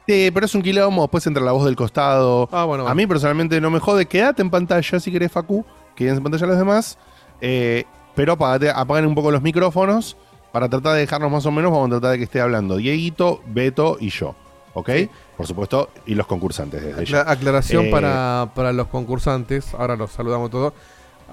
Sí, pero es un quilombo, después entra la voz del costado. Ah, bueno, A mí personalmente no me jode, quédate en pantalla si querés, Facu, quédense en pantalla los demás. eh, pero apagate, apaguen un poco los micrófonos para tratar de dejarnos más o menos, vamos a tratar de que esté hablando Dieguito, Beto y yo. ¿Ok? Por supuesto, y los concursantes desde ya. Aclaración Eh, para, para los concursantes. Ahora los saludamos todos.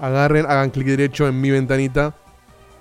Agarren, hagan clic derecho en mi ventanita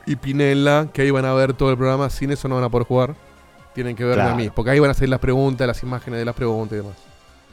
y Pinela, que ahí van a ver todo el programa. Sin eso no van a poder jugar. Tienen que verme Claro. a mí. Porque ahí van a salir las preguntas, las imágenes de las preguntas y demás.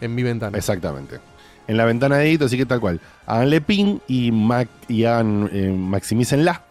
En mi ventana. Exactamente. En la ventana de Edito, así que tal cual. Háganle pin y, mac- y hagan, eh, maximícenla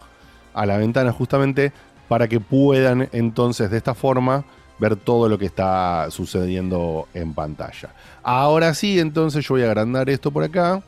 a la ventana justamente para que puedan entonces de esta forma ver todo lo que está sucediendo en pantalla. Ahora sí, entonces yo voy a agrandar esto por acá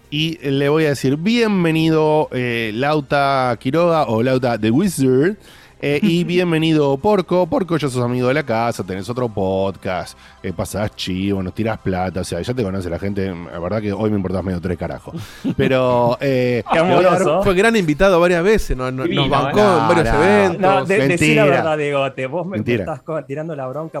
y le voy a decir bienvenido eh, Lauta Quiroga o Lauta The Wizard. Eh, y bienvenido Porco. Porco, ya sos amigo de la casa, tenés otro podcast, eh, pasás chivo, nos tirás plata, o sea, ya te conoce la gente. La verdad que hoy me importás medio tres carajos. Pero. Eh, amoroso. Fue gran invitado varias veces. no- no- Divino, nos bancó ¿eh? en varios No, eventos. No, de, decí la verdad, Diegote. Vos me, me Mentira. estás tirando la bronca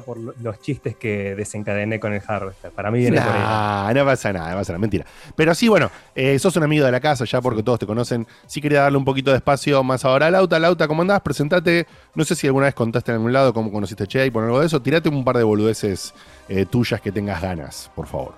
por lo- los chistes que desencadené con el Harvester. Para mí viene por ahí. No pasa nada, no pasa nada, mentira. Pero sí, bueno, eh, sos un amigo de la casa ya porque todos te conocen. Sí quería darle un poquito de espacio más ahora a Lauta. Lauta, ¿cómo andás? Presentate. No sé si alguna vez contaste en algún lado cómo conociste a Che y por algo de eso. Tirate un par de boludeces eh, tuyas que tengas ganas, por favor.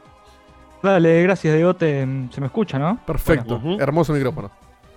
Dale, gracias, Diegote. ¿Se me escucha, no? Perfecto. Hermoso micrófono.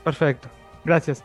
Perfecto. Gracias.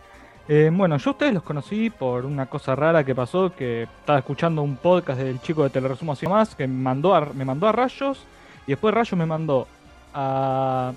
Eh, bueno, yo a ustedes los conocí por una cosa rara que pasó, que estaba escuchando un podcast del chico de Teleresumo así más, que me mandó a, me mandó a Rayos, y después Rayos me mandó a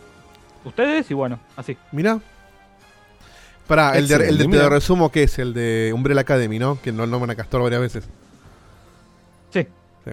ustedes, y bueno, así. Mirá. Pará, el de, el de resumo que es el de Umbrella Academy, ¿no? Que no nombran a Castor varias veces. Sí.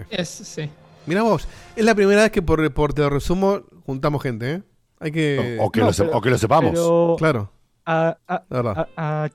Es, sí. Mirá vos, es la primera vez que por, por te lo resumo juntamos gente, ¿eh? Hay que. O- o que lo o que lo sepamos. pero Claro. A, a- La verdad. a- a-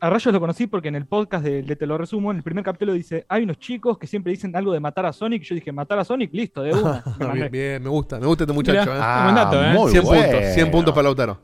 a Rayos lo conocí porque en el podcast de, de Te lo resumo, en el primer capítulo dice, hay unos chicos que siempre dicen algo de matar a Sonic, y yo dije, matar a Sonic, listo, de una. Bien, bien, me gusta, me gusta este muchacho. Mirá, ¿eh? Ah, dato, ¿eh? muy 100 bueno. puntos, 100 puntos para Lautaro.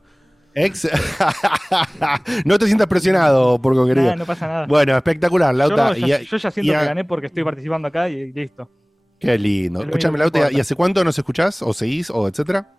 Ex no te sientas presionado, por querido. Nah, no pasa nada. Bueno, espectacular, Lauta. Yo, ya, Y- yo ya y siento que gané porque estoy participando acá y listo. Qué lindo. Escúchame, Lauta, ¿y hace cuánto nos escuchás? ¿O seguís? ¿O etcétera?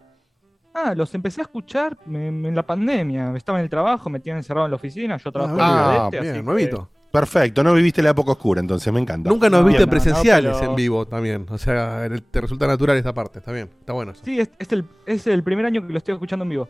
Ah, los empecé a escuchar en la pandemia. Estaba en el trabajo, me tenían encerrado en la oficina. Yo trabajo en Ah, el bien, así nuevito. Perfecto, no viviste la época oscura, entonces me encanta. Nunca nos No, viste no, no, presenciales pero- en vivo también. O sea, te resulta natural esta parte. Está bien, está bueno. eso. Sí, es, es el, es el primer año que lo estoy escuchando en vivo.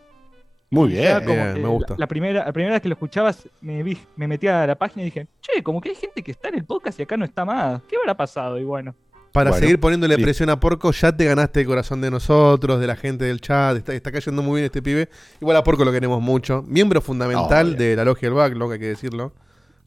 Muy Ya bien. como Bien, que me gusta. La, la primera, la primera vez que lo escuchabas, me, vi, me metí a la página y dije, che, como que hay gente que está en el podcast y acá no está más. ¿Qué habrá pasado? Y bueno. Para Bueno, seguir poniéndole presión a Porco, ya te ganaste el corazón de nosotros, de la gente del chat. Está, está cayendo muy bien este pibe. Igual a Porco lo queremos mucho. Miembro fundamental Obvio. de la Logia del Backlog, hay que decirlo.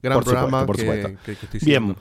Gran Por supuesto, programa por que, supuesto. que- que estoy Bien.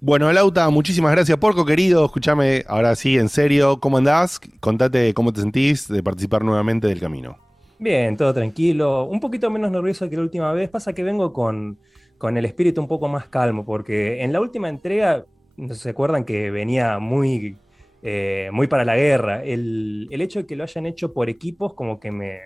Bueno, Lauta, muchísimas gracias, Porco, querido. Escúchame, ahora sí, en serio, ¿cómo andás? Contate cómo te sentís de participar nuevamente del camino. Bien, todo tranquilo. Un poquito menos nervioso que la última vez. Pasa que vengo con, con el espíritu un poco más calmo, porque en la última entrega, no se acuerdan que venía muy, eh, muy para la guerra. El, el hecho de que lo hayan hecho por equipos como que me,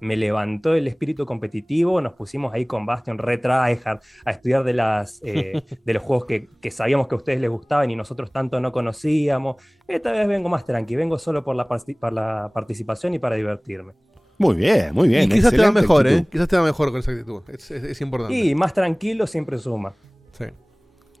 me levantó el espíritu competitivo. Nos pusimos ahí con Bastion re tryhard a estudiar de, las, eh, de los juegos que, que sabíamos que a ustedes les gustaban y nosotros tanto no conocíamos. Esta vez vengo más tranqui, vengo solo por la, por la participación y para divertirme. Muy bien, muy bien. y quizás te va mejor, actitud. ¿eh? Quizás te va mejor con esa actitud. Es, es- es importante. Y más tranquilo siempre suma. Sí.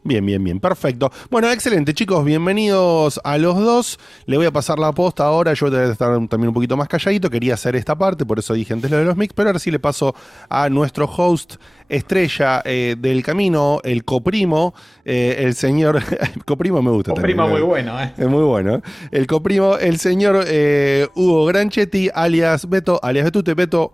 Bien, bien, bien, perfecto. Bueno, excelente, chicos, bienvenidos a los dos. Le voy a pasar la posta ahora. Yo voy a estar también un poquito más calladito. Quería hacer esta parte, por eso dije antes lo de los mix, pero ahora sí le paso a nuestro host estrella eh, del camino, el coprimo, eh, el señor. coprimo me gusta Coprimo también. muy bueno, ¿eh? Es muy bueno. El coprimo, el señor eh, Hugo Granchetti, alias Beto, alias Betute. Beto,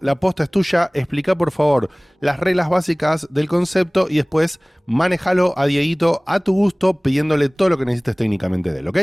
la posta es tuya. Explica, por favor, las reglas básicas del concepto y después manejalo a Dieguito a tu gusto, pidiéndole todo lo que necesites técnicamente de él, ¿ok?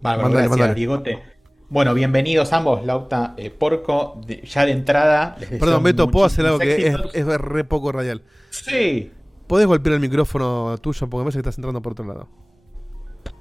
Mándale, gracias, mándale. Diegote. Bueno, bienvenidos ambos, Lauta, eh, Porco. de- ya de entrada. les Perdón, Beto, ¿puedo hacer algo que es, es re poco radial? Sí. ¿Podés golpear el micrófono tuyo? Porque me parece que estás entrando por otro lado.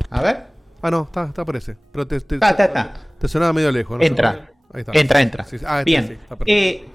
A ver. Ah, no, está, está por ese. Pero te, te, Está, está, está. te sonaba medio lejos. ¿no? Entra. Ahí está. Entra, entra. Sí, sí. Ah, este bien. sí, está perfecto. Eh,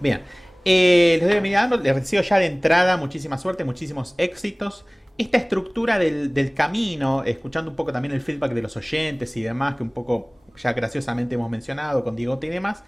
bien. Eh, les doy mirando, les deseo ya de entrada muchísima suerte, muchísimos éxitos. Esta estructura del, del camino, escuchando un poco también el feedback de los oyentes y demás, que un poco ya graciosamente hemos mencionado con Diego y demás,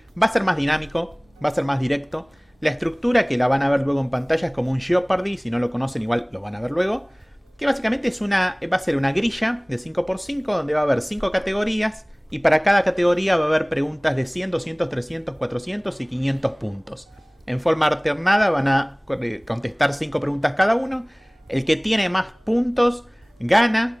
va a ser más dinámico, va a ser más directo. La estructura que la van a ver luego en pantalla es como un Jeopardy, si no lo conocen igual lo van a ver luego. Que básicamente es una, va a ser una grilla de 5x5 donde va a haber 5 categorías y para cada categoría va a haber preguntas de 100, 200, 300, 400 y 500 puntos. En forma alternada van a eh, contestar 5 preguntas cada uno. El que tiene más puntos gana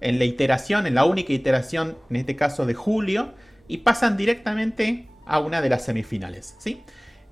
en la iteración, en la única iteración, en este caso de julio, y pasan directamente a una de las semifinales. ¿sí?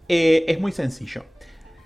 Eh, es muy sencillo.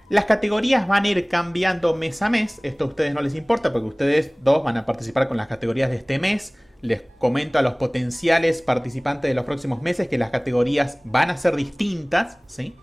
Las categorías van a ir cambiando mes a mes. Esto a ustedes no les importa porque ustedes dos van a participar con las categorías de este mes. Les comento a los potenciales participantes de los próximos meses que las categorías van a ser distintas. ¿sí?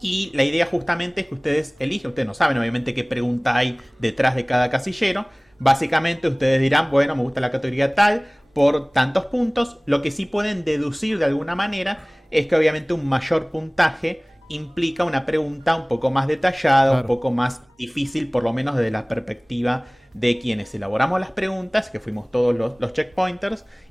Y la idea justamente es que ustedes eligen, ustedes no saben obviamente qué pregunta hay detrás de cada casillero. Básicamente ustedes dirán, bueno, me gusta la categoría tal por tantos puntos. Lo que sí pueden deducir de alguna manera es que obviamente un mayor puntaje implica una pregunta un poco más detallada, un poco más difícil, por lo menos desde la perspectiva de quienes elaboramos las preguntas, que fuimos todos los, los checkpointers,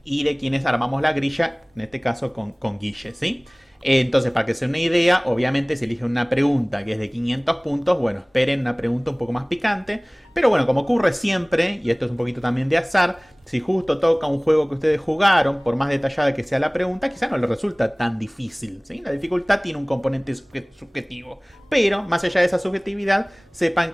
y de quienes armamos la grilla, en este caso con, con Guille, ¿sí? Entonces, para que se una idea, obviamente se elige una pregunta que es de 500 puntos. Bueno, esperen una pregunta un poco más picante. Pero bueno, como ocurre siempre, y esto es un poquito también de azar, si justo toca un juego que ustedes jugaron, por más detallada que sea la pregunta, quizá no les resulta tan difícil. La dificultad tiene un componente subje- subjetivo. Pero, más allá de esa subjetividad, sepan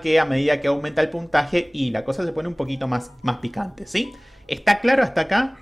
que a medida que aumenta el puntaje y la cosa se pone un poquito más, más picante. ¿sí? ¿Está claro hasta acá?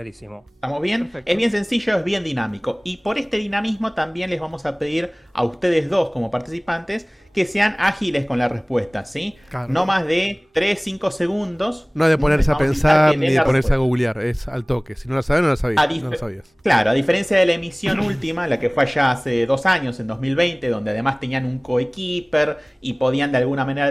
Clarísimo. ¿Estamos bien? Es bien sencillo, es bien dinámico. Y por este dinamismo también les vamos a pedir a ustedes dos como participantes que sean ágiles con la respuesta, ¿sí? Claro. No más de 3, 5 segundos. No de ponerse a pensar ni de la ponerse a googlear. Es al toque. Si no lo sabes, no lo sabías. A No dif- lo sabías. Claro, a diferencia de la emisión última, la que fue allá hace dos años, en 2020, donde además tenían un coequiper y podían de alguna manera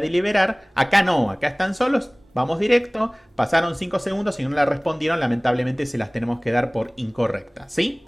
deliberar, acá no, acá están solos, vamos directo, pasaron 5 segundos y no la respondieron, lamentablemente se las tenemos que dar por incorrecta, ¿sí?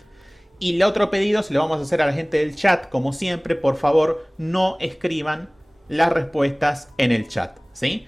Y el otro pedido se lo vamos a hacer a la gente del chat, como siempre, por favor, no escriban las respuestas en el chat, ¿sí?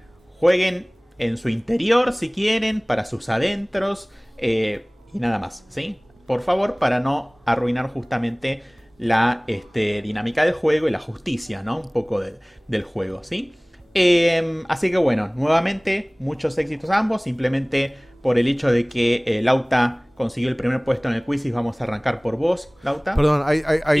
Jueguen en su interior si quieren, para sus adentros, eh, y nada más, ¿sí? por favor, para no arruinar justamente la este, dinámica del juego y la justicia, ¿no? Un poco de- del juego, ¿sí? Eh, así que bueno, nuevamente, muchos éxitos a ambos. Simplemente por el hecho de que eh, Lauta consiguió el primer puesto en el quiz y vamos a arrancar por vos, Lauta. Perdón, hay, hay, hay,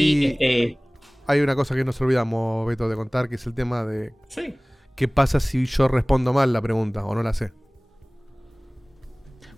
Y, hay una cosa que nos olvidamos, Beto, de contar, que es el tema de Sí. qué pasa si yo respondo mal la pregunta o no la sé.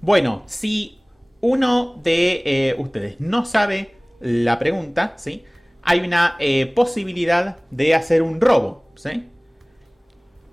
Bueno, si uno de eh, ustedes no sabe la pregunta, ¿sí? Hay una eh, posibilidad de hacer un robo, ¿sí?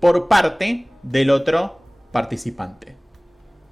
Por parte del otro participante.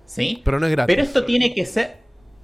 ¿Sí? Pero no es gratis. Pero esto tiene que ser.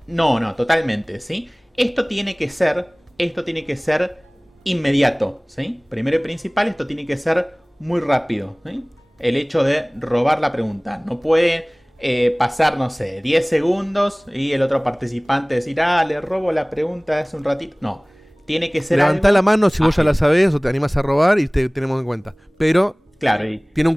No, no, totalmente, ¿sí? Esto tiene que ser. Esto tiene que ser inmediato, ¿sí? Primero y principal, esto tiene que ser muy rápido, ¿sí? El hecho de robar la pregunta. No puede eh, pasar, no sé, 10 segundos y el otro participante decir, ah, le robo la pregunta hace un ratito. No. Tiene que ser Levantá algo- la mano si vos ya la sabés o te animas a robar y te tenemos en cuenta. Pero Claro, y- tiene un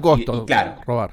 costo y- claro. robar.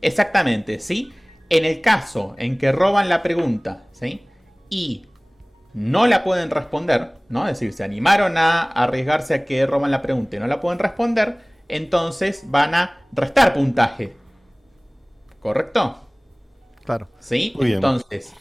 Exactamente, ¿sí? En el caso en que roban la pregunta, ¿sí? Y no la pueden responder, ¿no? Es decir, se animaron a arriesgarse a que roban la pregunta y no la pueden responder, entonces van a restar puntaje. ¿Correcto? Claro. ¿Sí? Muy bien. Entonces,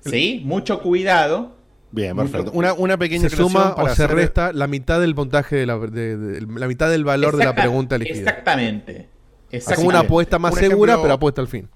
¿sí? Mucho cuidado. Bien, perfecto. Una, una pequeña Se suma aclaración o para se hacer- resta la mitad del puntaje de la, de- de- la mitad del valor de la pregunta elegida. Exactamente. Es como una apuesta más Un segura, ejemplo- pero apuesta al fin.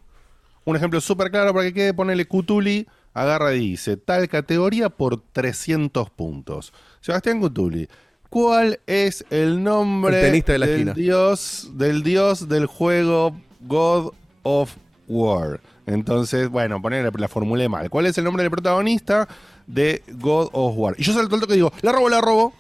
Un ejemplo súper claro para que quede, ponele Cutuli, agarra y dice, tal categoría por 300 puntos. Sebastián Cutuli, ¿cuál es el nombre El tenista de la del, esquina. dios, del dios del juego God of War? Entonces, bueno, poner la formulé mal. ¿Cuál es el nombre del protagonista de God of War? Y yo salto al toque y digo, la robo, la robo.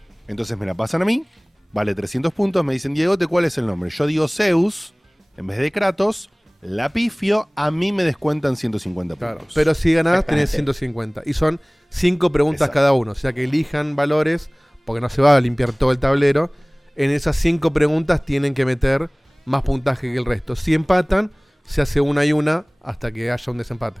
Entonces me la pasan a mí, vale 300 puntos, me dicen, Diego, ¿de cuál es el nombre? Yo digo Zeus, en vez de Kratos, la pifio, a mí me descuentan 150 puntos. Pero si ganás, tenés Exactamente. 150. Y son 5 preguntas cada uno. O sea que elijan valores, porque no se va a limpiar todo el tablero. En esas 5 preguntas tienen que meter más puntaje que el resto. Si empatan, se hace una y una hasta que haya un desempate.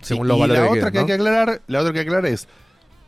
Según Sí, los y valores la que otra queden, que hay que aclarar, la otra que hay que aclarar es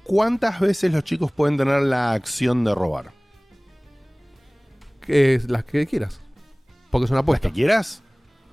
¿cuántas veces los chicos pueden tener la acción de robar? Que es las que quieras. Porque es una apuesta. que quieras?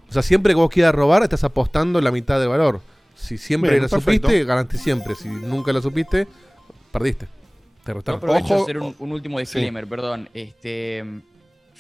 O sea, siempre que vos quieras robar, estás apostando la mitad del valor. Si siempre Bien, la perfecto. supiste, ganaste siempre. Si nunca la supiste, perdiste. Te Yo restaron. aprovecho Ojo- de hacer un, un último disclaimer, perdón. Este,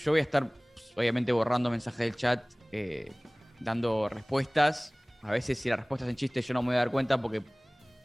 yo voy a estar, obviamente, borrando mensajes del chat, eh, dando respuestas. A veces, si la respuesta es en chiste, yo no me voy a dar cuenta porque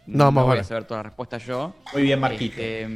No, más voy vale. a saber todas las respuestas yo. Muy bien, Marquito. Este,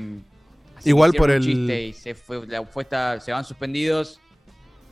Igual por el- chiste y se, fue, la respuesta, se van suspendidos.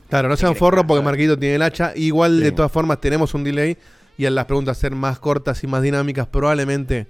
Claro, no sean forros porque Marquito tiene el hacha. Igual, de todas formas, tenemos un delay. Y al las preguntas ser más cortas y más dinámicas, probablemente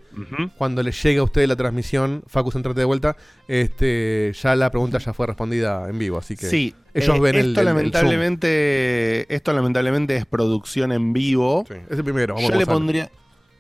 cuando les llegue a ustedes la transmisión, Facu, entrate de vuelta, este, ya la pregunta ya fue respondida en vivo. Así que Sí, ellos eh, ven esto el- el Zoom. lamentablemente, esto lamentablemente es producción en vivo. es el primero, vamos yo le pondría,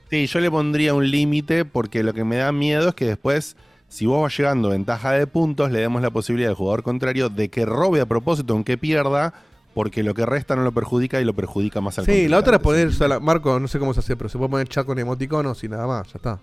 sí, yo le pondría un límite porque lo que me da miedo es que después, si vos vas llegando a ventaja de puntos, le demos la posibilidad al jugador contrario de que robe a propósito, aunque pierda, porque lo que resta no lo perjudica y lo perjudica más al Sí, la otra es poner, o sea, la- Marco, no sé cómo se hace, pero se puede poner chat con emoticonos y nada más, ya está.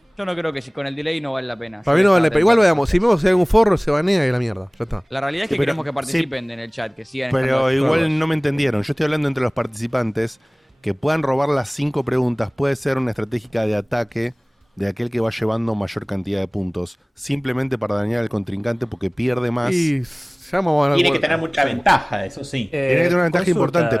Yo no creo que si con el delay no vale la pena. Para Yo mí no vale, estar pero igual atento. veamos, si vemos si hay algún forro, se banea y la mierda, ya está. La realidad es que Pero- queremos que sí. participen en el chat, que sigan estando Pero activos. igual no me entendieron. Yo estoy hablando entre los participantes que puedan robar las cinco preguntas. Puede ser una estratégica de ataque de aquel que va llevando mayor cantidad de puntos. Simplemente para dañar al contrincante porque pierde más. Y ya vamos a Tiene que tener mucha ventaja, eso sí. Tiene que tener una ventaja importante,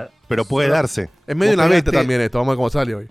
pero puede darse. En medio de una beta también esto, vamos a ver cómo sale hoy.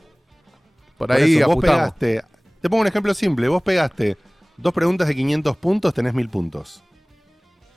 Por Por ahí eso, vos pegaste. Te pongo un ejemplo simple. Vos pegaste dos preguntas de 500 puntos, tenés 1000 puntos.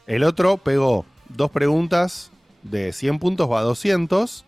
El otro pegó dos preguntas de 100 puntos, va a 200.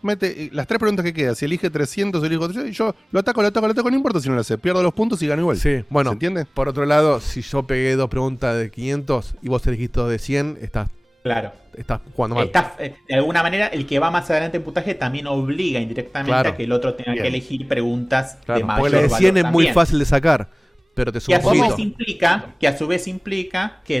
Mete eh, las tres preguntas que quedan. Si elige 300, elijo 400. Y yo lo ataco, lo ataco, lo ataco. No importa si no lo sé. Pierdo los puntos y gano igual. Sí, bueno. ¿Se entiende? Por otro lado, si yo pegué dos preguntas de 500 y vos elegiste dos de 100, estás, Claro. estás jugando mal. Está- eh, de alguna manera, el que va más adelante en puntaje también obliga indirectamente Claro. a que el otro tenga Bien. que elegir preguntas de Claro, mayor porque la de valor 100 es muy fácil de sacar, pero te Que a, su vez poquito. implica, que a su vez implica que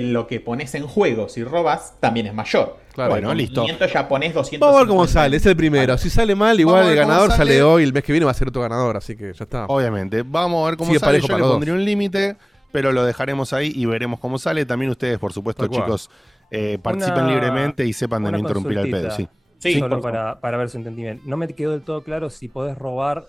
lo que pones en juego, si robas, también es mayor. Claro. Bueno, listo. Movimiento japonés 200. Vamos a ver cómo sale, es el primero. Si sale mal, igual el ganador sale. sale hoy, el mes que viene va a ser otro ganador, así que ya está. Obviamente. Vamos a ver cómo Sigue sale. parejo Yo para le los pondría un límite, pero lo dejaremos ahí y veremos cómo sale. También ustedes, por supuesto, Tal chicos, eh, participen Una- libremente y sepan de no interrumpir al pedo. Sí. Solo para, para ver si entendí bien. No me quedó del todo claro si podés robar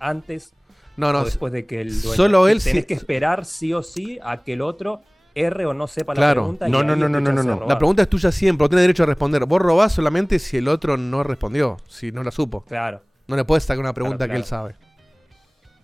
antes No, no, o después de que el dueño. solo él Tenés sí- que esperar sí o sí a que el otro erre o no sepa la Claro. pregunta. y No, no, no, no, no, no, no. La pregunta es tuya siempre, vos tenés derecho a responder. Vos robás solamente si el otro no respondió, si no la supo. Claro. No le puedes sacar una pregunta Claro, que él sabe.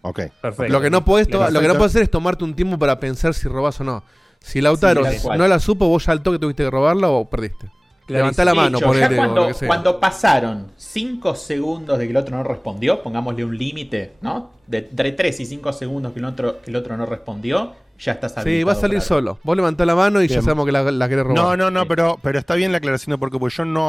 Ok. Perfecto. Lo que no puedes lo que no puedes hacer es tomarte un tiempo para pensar si robás o no. Si Lautaro Sí, cual. no la supo, vos ya al toque tuviste que robarla o perdiste. Clarísimo. Levantá la De mano, hecho, o lo cuando, que sea. cuando pasaron 5 segundos de que el otro no respondió, pongámosle un límite, ¿no? De entre 3 y 5 segundos que el otro, que el otro no respondió, ya estás Sí, habilitado va a salir solo. Vos levantás la mano y ya sabemos que la, la querés robar. No, no, no, pero, pero está bien la aclaración de por qué, porque yo no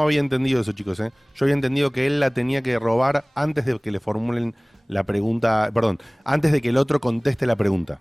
había entendido eso, chicos. ¿eh? Yo había entendido que él la tenía que robar antes de que le formulen la pregunta, perdón, antes de que el otro conteste la pregunta.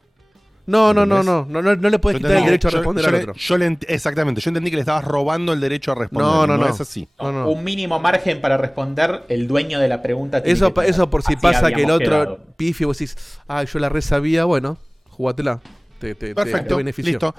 No, no, no, no, no, no, no le puedes quitar el derecho a responder yo al le- otro. yo le ent- exactamente, yo entendí que le estabas robando el derecho a responder. No, no, no. es así. No, no. Un mínimo margen para responder, el dueño de la pregunta tiene Eso, eso por si Así pasa que el otro quedado. pifi y vos decís, ah, yo la re sabía, bueno, jugátela. Te, te, Perfecto, benefició. listo.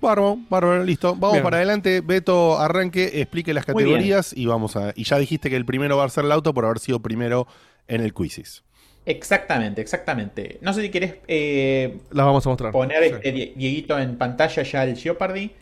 Bárbaro, bárbaro, listo. Vamos Bien. para adelante. Beto, arranque, explique las categorías y vamos a. Y ya dijiste que el primero va a ser el auto por haber sido primero en el quizzes. Exactamente, exactamente. No sé si querés eh, Las vamos a mostrar. poner Sí. este Die- Dieguito en pantalla ya el Jeopardy.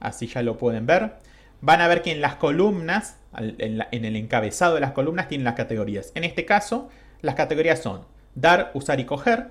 Así ya lo pueden ver. Van a ver que en las columnas, en, la- en el encabezado de las columnas, tienen las categorías. En este caso, las categorías son dar, usar y coger,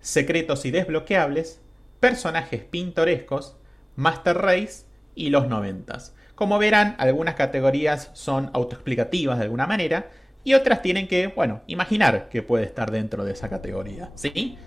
secretos y desbloqueables, personajes pintorescos, Master Race y los noventas. Como verán, algunas categorías son autoexplicativas de alguna manera y otras tienen que, bueno, imaginar que puede estar dentro de esa categoría. ¿Sí?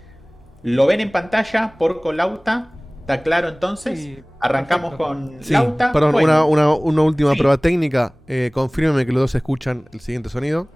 Lo ven en pantalla por Colauta. ¿Está claro entonces? Arrancamos con Sí, Lauta. perdón, Bueno, una, una, una última Sí. prueba técnica. Eh, confírmeme que los dos escuchan el siguiente sonido.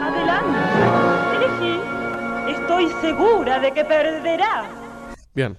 Adelante, elegí. Estoy segura de que perderás. Bien.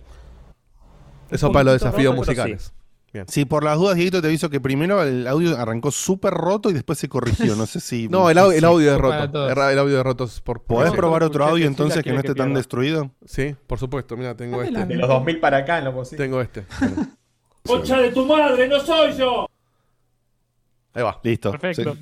Eso para los desafíos musicales. Bien. Sí, por las dudas, Dieguito, te aviso que primero el audio arrancó súper roto y después se corrigió. No sé si. No, el, au- el sí. audio es roto. El, audio es roto es por. ¿Podés por- probar otro audio entonces que no esté que tan destruido? Sí, por supuesto. Mira, tengo este. de los 2000 para acá en lo posible. Tengo este. ¡Concha de tu madre, no soy yo! Ahí va. Listo. Perfecto.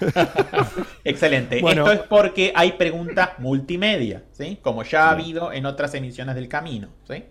Excelente. Bueno. Esto es porque hay preguntas multimedia, ¿sí? Como ya ha habido en otras emisiones del camino, ¿sí?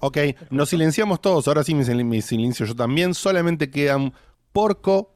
Ok, nos silenciamos todos. Ahora sí me, sil- me silencio yo también. Solamente quedan Porco,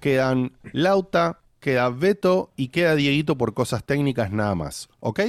quedan Lauta, queda Beto y queda Dieguito por cosas técnicas nada más. ¿Ok?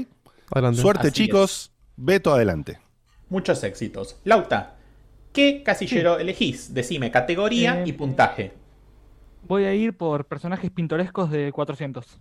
Adelante. Suerte, Así chicos. Beto, adelante. Muchos éxitos. Lauta, ¿qué casillero elegís? Decime categoría Eh, y puntaje. Voy a ir por personajes pintorescos de 400.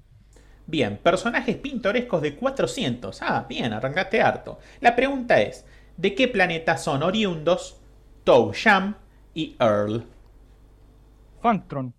Bien, personajes pintorescos de 400. Ah, bien, arrancaste harto. La pregunta es, ¿de qué planeta son oriundos Tou Sham y Earl? Funktron.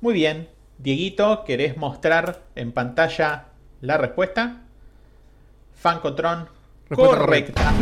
Muy bien. Dieguito, ¿querés mostrar en pantalla la respuesta? Fancotron. Correcta.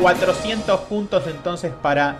400 puntos entonces para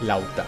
Lauta.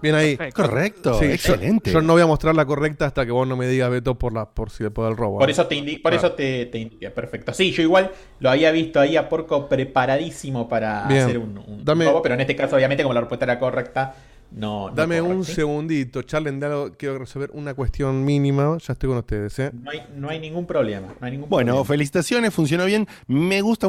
Bien ahí. Perfecto. Correcto, Sí, excelente. Yo, no voy a mostrar la correcta hasta que vos no me digas Beto por la por si después del robo. Por ¿eh? eso te indi- por eso te, te indiqué, perfecto. Sí, yo igual lo había visto ahí a Porco preparadísimo para Bien. hacer un, un Dame- robo, pero en este caso, obviamente, como la respuesta era correcta, no. no Dame un segundito, charlen. Quiero resolver una cuestión mínima. Ya estoy con ustedes, ¿eh? No hay, no hay ningún problema. No hay ningún Bueno, problema. felicitaciones, funcionó bien. Me gusta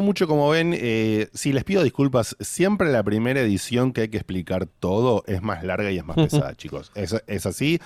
mucho como ven. eh, si les pido disculpas, siempre la primera edición que hay que explicar todo es más larga y es más pesada, chicos. Es, es así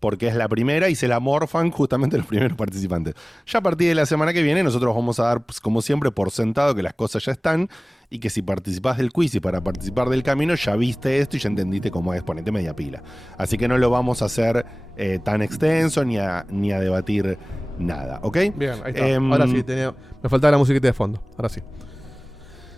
porque es la primera y se la morfan justamente los primeros participantes. Ya a partir de la semana que viene nosotros vamos a dar, pues, como siempre, por sentado que las cosas ya están y que si participás del quiz y para participar del camino ya viste esto y ya entendiste cómo es, ponete media pila. Así que no lo vamos a hacer eh, tan extenso ni a, ni a debatir nada, ¿ok? Bien, ahí está. Em, Ahora sí, tenía, me faltaba la musiquita de fondo. Ahora sí.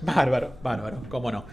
Bárbaro, bárbaro, cómo no.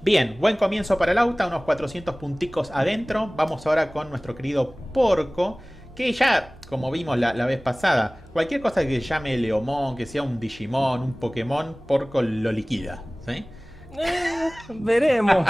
Bien, buen comienzo para el auta, unos 400 punticos adentro. Vamos ahora con nuestro querido Porco, que ya, como vimos la, la vez pasada, cualquier cosa que llame Leomon, que sea un Digimon, un Pokémon, Porco lo liquida. ¿sí? Eh, veremos.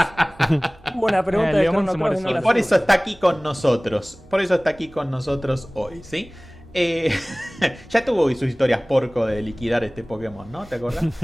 Buena pregunta Eh, de Leomón no Por eso está aquí con nosotros. Por eso está aquí con nosotros hoy, ¿sí? Eh, ya tuvo sus historias porco de liquidar este Pokémon, ¿no? ¿Te acordás?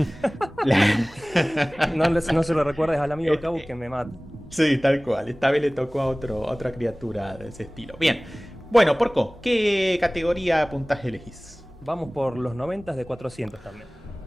No, se lo recuerdes al amigo Cabo que me mata. Sí, tal cual. Esta vez le tocó a, otro, a otra criatura de ese estilo. Bien. Bueno, Porco, ¿qué categoría puntaje elegís? Vamos por los 90 de 400 también.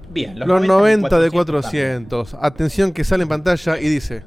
Bien, Los 90 de 400 400. Atención que sale en pantalla y dice.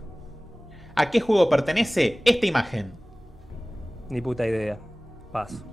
¿A qué juego pertenece esta imagen? Ni puta idea. Paso.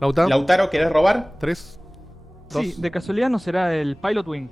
Lautaro. Lautaro, ¿querés robar? Tres. Sí, de casualidad no será el Pilot Wing.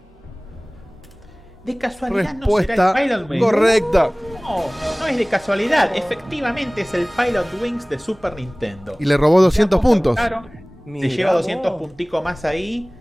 De casualidad Respuesta no será el Pilot Wings. correcta. No, no es de casualidad. Efectivamente es el Pilot Wings de Super Nintendo. Y le robó 200 puntos. Claro. Se lleva vos. 200 punticos más ahí.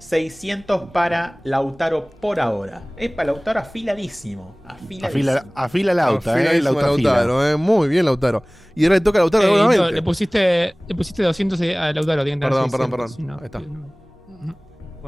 600 para Lautaro por ahora. Epa, Lautaro afiladísimo. Afiladísimo. Afila, afila Lauta, eh. Afila. Lautaro, eh. Muy bien, Lautaro. Y ahora le toca a Lautaro Eh, nuevamente. no, le, pusiste, le pusiste 200 a Lautaro. tiene Perdón, perdón, 600, perdón. no. Ahí está.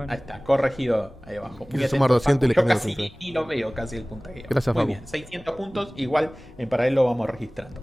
Ahí está, corregido ahí abajo. Quiere atento, sumar 200 y le Facu. cambia Yo casi ni, ni lo veo casi el puntaje. Gracias, Muy Facu. bien, 600 puntos, igual en paralelo vamos registrando.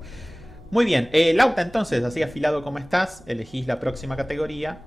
Muy bien, eh, Lauta entonces, así afilado como estás, elegís la próxima categoría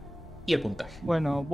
y el puntaje. Bueno,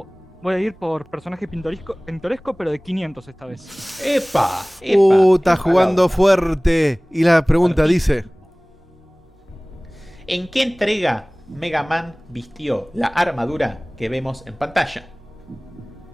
voy a ir por personaje pintoresco, pintoresco pero de 500 esta vez. ¡Epa! ¡Epa! Uh, está epa, jugando fuerte. Y la pregunta dice. ¿En qué entrega Mega Man vistió la armadura que vemos en pantalla?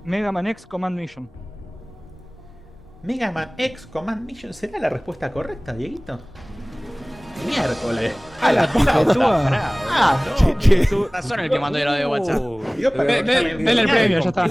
Mega Man X Command Mission. Mega Man X Command Mission, ¿será la respuesta correcta, Dieguito? Miércoles. A la puta. Ah. Razón el que mandó el audio de WhatsApp. Ve- escucharme Dale el premio, ya está.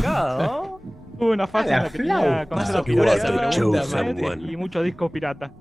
Tuve una fase en la que tenía pirata internet someone. y mucho disco pirata.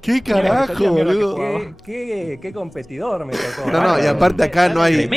¿Qué carajo, boludo? ¿Qué, qué, qué competidor me tocó. No, no, y aparte acá no hay.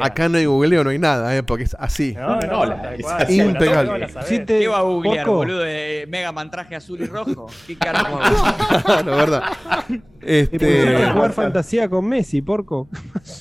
Acá no hay googleo, no hay nada, eh, porque es así. No, no, no, tal cual. Impecable. ¿Qué va a googlear, boludo? De Mega Man traje azul y rojo. ¿Qué carajo? la verdad. Te pusiste a Este, jugar fantasía con Messi, porco.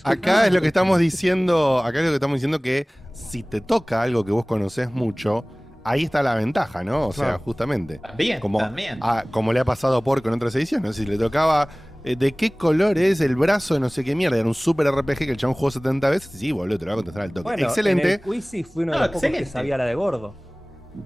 Acá es lo que estamos diciendo, acá es lo que estamos diciendo que si te toca algo que vos conocés mucho, ahí está la ventaja, ¿no? O sea, justamente. También, como, también. a- como le ha pasado a Porco en otras ediciones, si le tocaba eh, de qué color es el brazo de no sé qué mierda, era un super RPG que el chabón jugó 70 veces, sí, boludo, te lo va a contestar al toque. Bueno, Excelente. En el quiz sí fui uno de No, los pocos que sabía la de gordo.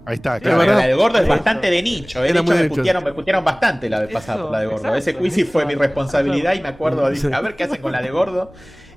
Ahí está, Claro, la de gordo es bastante de nicho. De Era hecho, me de putearon, me putearon bastante la vez pasada la de gordo. exacto, Ese quiz fue mi responsabilidad y me acuerdo, dije, a ver qué hacen con la de gordo.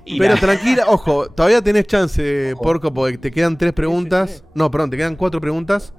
Y Pero la- tranquila, ojo, todavía tenés chance, Porco, porque te quedan tres preguntas. No, perdón, te quedan cuatro preguntas.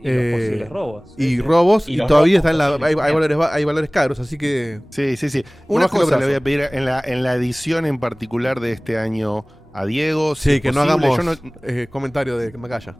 Y los eh, posibles robos. Y robos, Y todavía robos está en la, hay, valores, hay valores caros, así que. Sí, sí, sí. Una el cosa le voy a pedir en la, en la edición en particular de este año a Diego. Sí, que no hagamos yo no- eh, comentario de Macaya.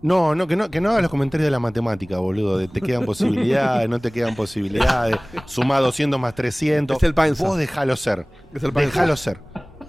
No, no, que no, que no hagas los comentarios de la matemática, boludo. De te quedan posibilidades, no te quedan posibilidades. Sumá 200 más 300. Es el panza. Vos déjalo ser. Es el panza. Déjalo ser.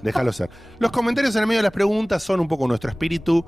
Déjalo ser. Los comentarios en el medio de las preguntas son un poco nuestro espíritu.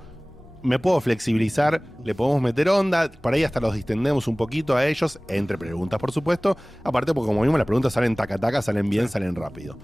Me puedo flexibilizar, le podemos meter onda, por ahí hasta los distendemos un poquito a ellos, entre preguntas, por supuesto. Aparte, porque como vimos, las preguntas salen taca taca, salen bien, salen rápido.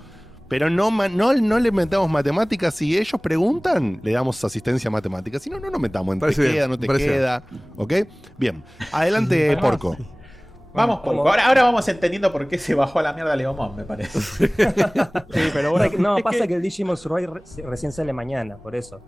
Pero no, no, no le metamos matemáticas. Si ellos preguntan, le damos asistencia matemática. Si no, no nos metamos en te bien, queda, no te parece bien. queda. ¿Ok? Bien. Adelante, Además, Porco. Vamos, Porco. Ahora, ahora vamos entendiendo por qué se bajó a la mierda Leomón, me parece. Sí, pero bueno, no, pasa que- que... el Digimon Survive re- recién sale mañana, por eso.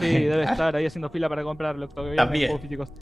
Sí, debe estar ahí haciendo fila para comprarlo. todavía También. juegos físicos.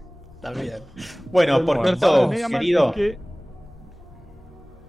También. Bueno, Mega Man querido. que-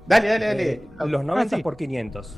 Dale, dale, dale. Eh, los 90 sí. por 500.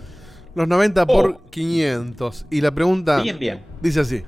Los 90 Oh. por 500. Y la pregunta Bien, bien. dice así.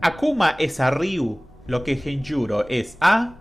Akuma es a Ryu, lo que Genjuro es a.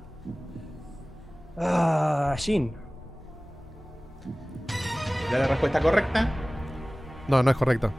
Ah, Jin. ¿Da la respuesta correcta? No, no es correcta.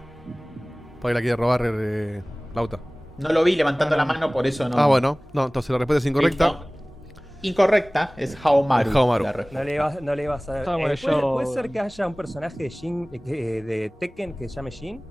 Porque la quiere robar eh, Lauta. No lo vi levantando la mano, por eso no. Ah, bueno. No, entonces la respuesta es incorrecta. Incorrecta, es Haomaru. Haomaru. No le ibas, no le ibas a bueno, Eh, ¿puede, yo- puede ser que haya un personaje de Jin, eh, eh, de Tekken que se llame Jin?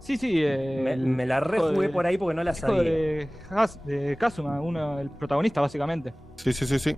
Sí, sí. eh, Me, la rejugué de- por ahí porque no la hijo sabía. de, Has- de Kazuma, uno, el protagonista, básicamente. Sí, sí, sí, sí.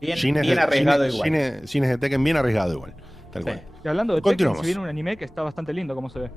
Bien, Jin es bien de- arriesgado Jin es- igual. Jin es- Jin es de Tekken bien arriesgado igual. Tal Sí. cual. Y hablando de Tekken, Continuamos. se viene un anime que está bastante lindo, como se ve.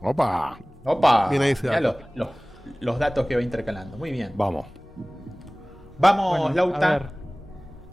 Opa. Opa. Bien ahí ese mirá dato. los, los- los datos que va intercalando. Muy bien. Vamos. Vamos, Bueno, Lauta. a ver.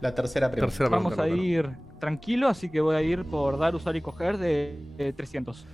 La tercera pregunta. Vamos a ir tranquilo, así que voy a ir por dar, usar y coger de, de 300.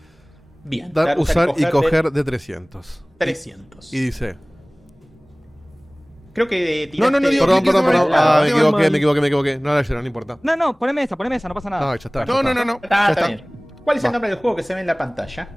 Bien. Dar, usar y coger de 300. 300. Y dice. Creo que No, no, no, tiraste- digo, perdón, perdón, perdón. Ah, me equivoqué, me equivoqué, me equivoqué. No la lleno, no importa. No, no, poneme esa, poneme esa, no pasa nada. No, ya está. No, no, no, no. Está, Ya está está. bien. ¿Cuál es el nombre del juego que se ve en la pantalla?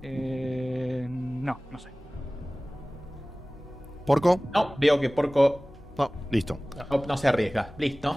Eh, no, no sé. ¿Porco? No, veo que Porco No, listo. no, no se arriesga. Listo.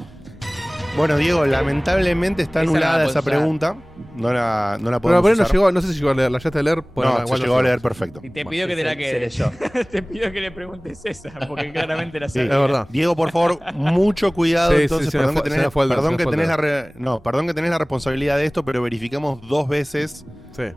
Bueno, Diego, lamentablemente está Esa no la anulada esa usar. pregunta. No la, no la Pero podemos por ahí no usar. llegó, no sé si llegó a leer, ¿la llegaste a leer? Pues, No, se llegó a leer perfecto. Y te Bueno, pido que te la quedes. te pido que le preguntes esa, porque claramente la Sí. sabes. Diego, por favor, mucho cuidado. Sí, entonces, perdón, que tenés, perdón que la re- no, perdón que tenés la responsabilidad de esto, pero verificamos dos veces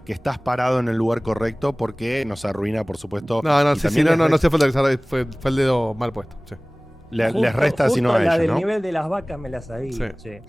que estás parado en el lugar correcto porque nos arruina, por supuesto. No, no, sí, sí, no, no, no hace falta que se fue, fue el dedo mal puesto. Sí. Le- Justo- les resta si no justo a la ellos, del ¿no? nivel de las vacas me la sabía. Sí. che.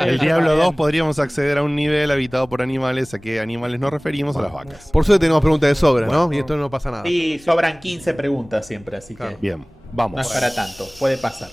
El Diablo 2 podríamos acceder a un nivel habitado por animales. ¿A qué animales nos referimos? A las vacas. Por suerte tenemos preguntas de sobra, ¿no? Y esto no pasa nada. Y sobran 15 preguntas siempre, así que Bien, vamos. no es para tanto. Puede pasar.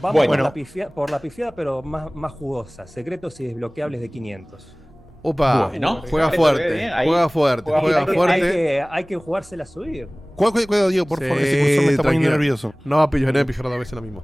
Vamos Bueno. por, la pifia- por la pifiada, pero más, más jugosa. Secretos y desbloqueables de 500. Opa, Bueno, juega fuerte, bien, ahí juega fuerte, juega juega hay, que, fuerte. hay, que, hay que jugársela a subir. Cuidado, Diego, por favor, ese cursor me está poniendo nervioso. No va a pillar, no pillar dos veces lo mismo.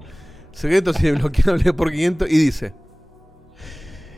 Secretos y desbloqueables por 500 y dice.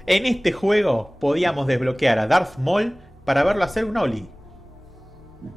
En este juego podíamos desbloquear a Darth Maul para verlo hacer un Ollie.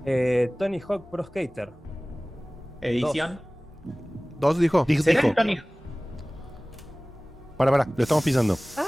Eh, Tony Hawk Pro Skater. Edición. ¿Dos dijo? Dijo, ¿Será dijo. Tony Para, para, lo estamos pisando. Ay,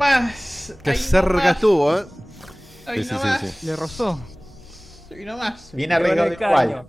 no más. Que cerca estuvo, ¿eh? Ay, Sí, sí, no sí, sí. Le rozó. Ay, no más. Viene Le arriesgado van de el caño. cuál.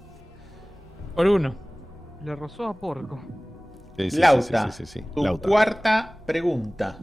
Por uno. Le rozó a Porco. Sí, sí, sí, Lauta. sí, sí, sí, sí. Tu Lauta. cuarta pregunta.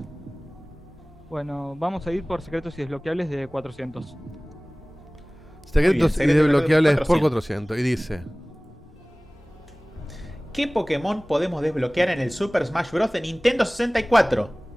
Bueno, vamos a ir por secretos y desbloqueables de 400. Secretos bien, y secretos desbloqueables de por 400. 400. Y dice. ¿Qué Pokémon podemos desbloquear en el Super Smash Bros. de Nintendo 64?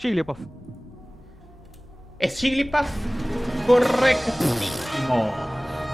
Jigglypuff. ¿Es Jigglypuff? Correctísimo.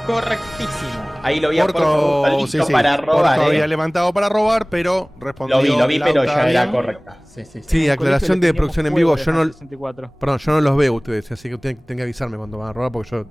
Correctísimo. Ahí lo vi a Porco Porco, listo sí, sí. para robar. Porco ¿eh? había levantado para robar, pero respondió. Lo vi, lo vi, pero ya era correcta. Sí, sí, sí. Sí, En aclaración de producción en vivo. Yo no, Final 64. perdón, yo no los veo ustedes, así que tienen, tienen que avisarme cuando van a robar porque yo.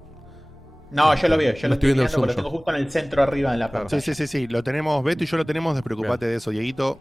No, yo lo veo, yo lo estoy estoy viendo mirando, pero tengo justo en el centro arriba de la Sí, pantalla. sí, sí, sí. Lo tenemos, Beto y yo lo tenemos. Despreocupate de eso, Dieguito.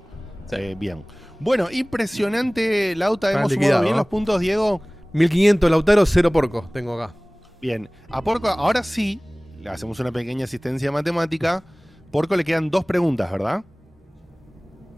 Eh, bien. Bueno, impresionante, Lauta. Hemos liquidado, sumado bien ¿no? los puntos, Diego. 1500 Lautaro, 0 porco. Tengo acá. Bien. A Porco, ahora sí, le hacemos una pequeña asistencia matemática. Porco le quedan dos preguntas, ¿verdad?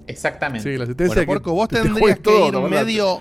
Exactamente. Sí, la asistencia Bueno, que Porco, vos te tendrías que ir medio.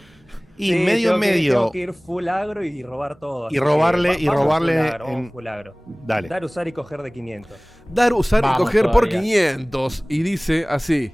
Y Sí, medio tengo que- medio. tengo que ir full agro y robar todo. Y que robarle- y robarle full agro, vamos en- full agro. Dale. Dar, usar y coger de 500. Dar, usar Vamos y coger por todavía. 500. Y dice así.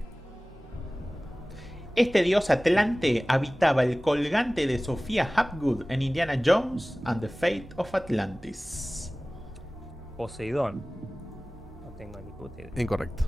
Este dios Atlante habitaba el colgante de Sofía Hapgood en Indiana Jones and the Fate of Atlantis. Poseidón. No tengo ni puta idea. Incorrecto.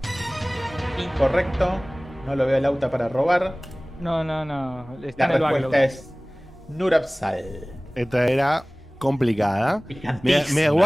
Incorrecto. No lo veo el auto para robar. No, no, no. Está La en el backlog. respuesta es Nurapsal. Esta era complicada.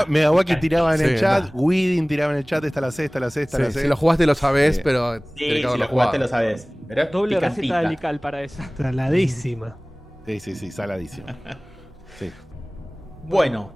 Megawaki tiraba en el chat, no. Widin tiraba en el chat, esta la sé, esta la sé, esta Sí, la sé. si lo jugaste lo sabés, Sí. pero. Sí, si lo jugaste jugado. lo sabes. Pero es Doble receta picantita. de Lical para esa. Saladísima. Sí, sí, sí, saladísimo. Sí. Bueno,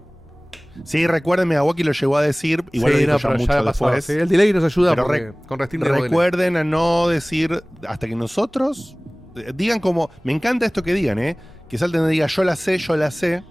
Sí, recuerden, Megawaki lo llegó a decir, igual Sí, lo dijo no, ya mucho ya después. Sí, el delay nos ayuda Pero porque con Restin. Recuerden a no decir hasta que nosotros eh, digan como, me encanta esto que digan, ¿eh? Que salten y diga yo la sé, yo la sé.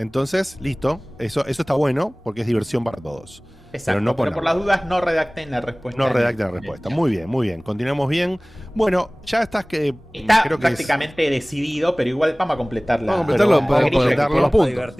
Entonces, listo, eso, eso está bueno porque es diversión para todos. exacto. Pero no pero ponerlo. por las dudas no redacten la respuesta. No en redacten la respuesta. Muy bien, muy bien. Continuamos bien. Bueno, ya estás que. Está creo que es- prácticamente decidido, pero igual vamos a completarla. Vamos a completarlo por, por- por que- los puntos.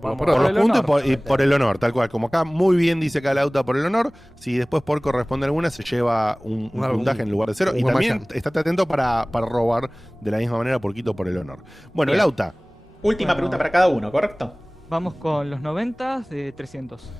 por los por puntos. y por, por el honor, tal cual. Como acá muy bien dice acá Lauta por el honor. Si después por corresponde alguna, se lleva un, un Un- puntaje en lugar de cero. un Y también estate atento para, para robar de la misma manera, poquito por el honor. Bueno, Bien. Lauta. Última Bueno. pregunta para cada uno, ¿correcto? Vamos con los 90 de 300.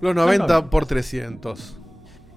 Los 90 No, no. por 300.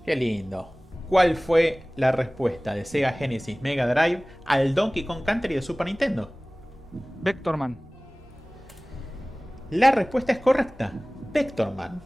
Qué lindo. ¿Cuál fue la respuesta de Sega Genesis Mega Drive al Donkey Kong Country de Super Nintendo? Vectorman. La respuesta es correcta. Vectorman.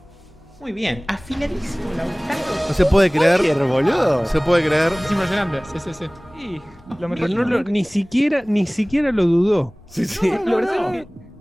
Muy bien, afiladísimo Lautaro. No se puede creer. Boludo. Se puede creer. Es impresionante, sí, sí, sí. Lo mejor no lo- ni siquiera, ni siquiera lo dudó. Sí, sí. No.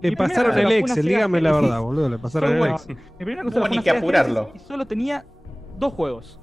Le pasaron el Excel, dígame la verdad, boludo. Le pasaron el. Excel. Mi primera cosa ni que apurarlo. Y solo tenía dos juegos.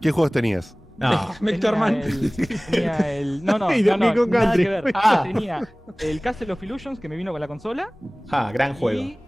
¿Qué juegos tenías? No. Vectorman. Tenía el, tenía el- no, no, no, no, nada Country. que ver. Ah. Tenía el Castle of Illusions que me vino con la consola Ah, gran juego. y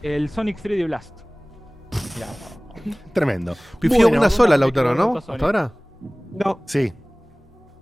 el Sonic 3D Blast. Tremendo. Pifió Bueno, una sola, Lautaro, ¿no? Hasta ahora. No, Sí.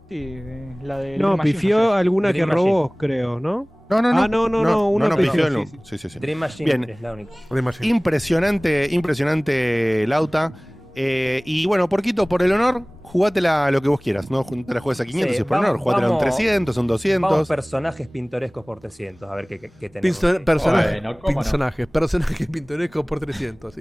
Sí, la de no, Dream pifió alguna que Machine. robó, creo, ¿no? No, no, no. Ah, no, no, no, una no, pifió, no. Sí, sí, sí. Dream Machine Bien. es la única. Impresionante, impresionante Lauta. Eh, y bueno, Porquito, por el honor, jugátela lo que vos quieras. No te la juegues a 500 Sí, si es por vamos- honor. Jugátela un vamos- 300, un Vamos 200. personajes pintorescos por 300, a ver qué, qué- qué tenemos. Pinto- personaje- Bueno, ¿cómo no? personajes, personajes pintorescos por 300. Y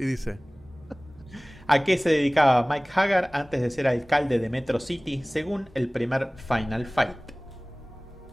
dice: ¿A qué se dedicaba Mike Hagar antes de ser alcalde de Metro City según el primer Final Fight?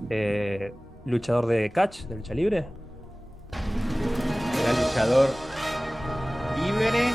Eh, luchador de catch, de lucha libre. Era luchador libre.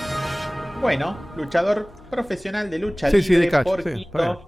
Bueno, luchador profesional de lucha Sí, sí, libre. de catch, sí, Porquito. está bien.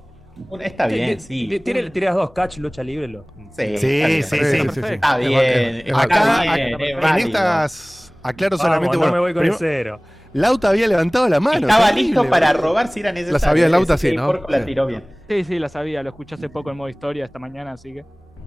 Un- está bien, sí. Tire las dos, catch, lucha libre. Lo... Sí, Sí, sí, sí, sí, sí. Está Es bien. Acá, En estas. Aclaro Vamos, solamente. no bueno, me voy con el primero- cero. Lauta había levantado la mano. Estaba terrible, listo para robar si era necesario. La sabía Lauta, sí, ¿no? Porco la Sí. tiró bien. Sí, sí, la sabía, lo escuché hace poco en modo historia esta mañana, así que.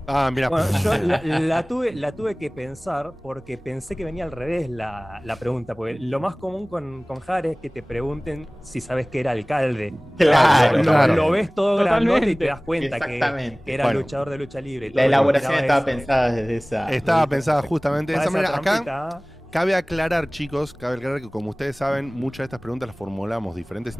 Ah, mira. Bueno, yo la, la tuve, la tuve que pensar porque pensé que venía al revés la, la pregunta. Porque lo más común con, con Jare es que te pregunten si sabes que era alcalde. Claro, lo, claro. lo ves todo grandote y te das cuenta que, era Bueno. luchador de lucha libre. La elaboración estaba eso. pensada desde esa. Estaba pensada justamente de esa manera. Acá. Cabe aclarar, chicos, cabe aclarar que como ustedes saben, muchas de estas preguntas las formulamos diferentes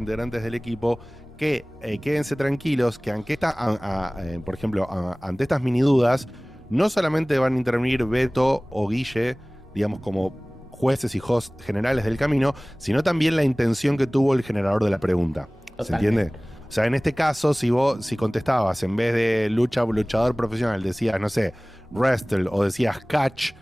integrantes del equipo, que eh, quédense tranquilos, que aunque esta, a- a- eh, por ejemplo, a- ante estas mini dudas, no solamente van a intervenir Beto o Guille, digamos, como jueces y hosts generales del camino, sino también la intención que tuvo el generador de la pregunta. ¿Se entiende? O sea, en este caso, si vos, si contestabas en vez de lucha, luchador profesional, decías, no sé, wrestle o decías catch,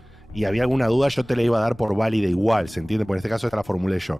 y había alguna duda, yo te la iba a dar por válida igual, ¿se entiende? Por este caso esta la formulé yo.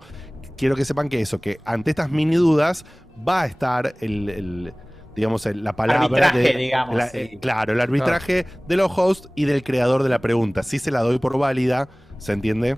Quiero que sepan que eso, que ante estas mini dudas va a estar el, el, digamos, el- la palabra Arbitraje, de- digamos, la- sí. eh, claro, el arbitraje de los hosts y del creador de la pregunta. Si se la doy por válida, ¿se entiende?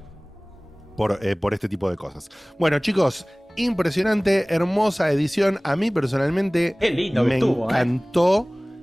Por, eh, por este tipo de cosas. Bueno, chicos, impresionante, hermosa edición. A mí personalmente Qué lindo que me estuvo, ¿eh?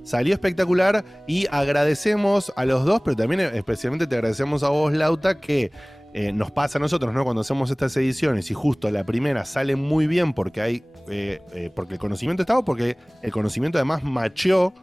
Salió espectacular y agradecemos a los dos, pero también especialmente te agradecemos a vos, Lauta, que eh, nos pasa a nosotros, ¿no? Cuando hacemos estas ediciones y justo la primera sale muy bien porque hay, eh, eh, porque el conocimiento estaba, porque el conocimiento además macheó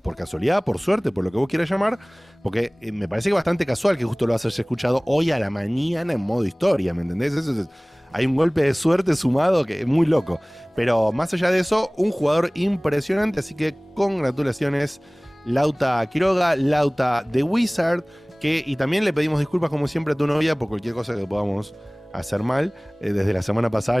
por casualidad, por suerte, por lo que vos quieras llamar, porque me parece bastante casual que justo lo hayas escuchado hoy a la mañana en modo historia, ¿me entendés? Eso es- hay un golpe de suerte sumado que es muy loco. Pero más allá de eso, un jugador impresionante, así que congratulaciones, Lauta Quiroga, Lauta The Wizard, que, y también le pedimos disculpas como siempre a tu novia por cualquier cosa que podamos hacer mal. Eh, desde la semana pasada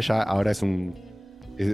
ya ahora es un...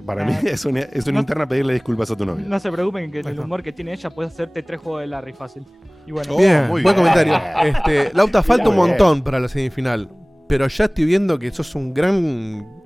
para mí es una, es una interna pedirle disculpas a tu novia. No se preocupen que el humor que tiene ella puede hacerte tres juegos de Larry fácil. Y bueno, Bien, Oh, muy buen bien. comentario. Este, Lauta, falta un montón para la semifinal. Pero ya estoy viendo que sos un gran.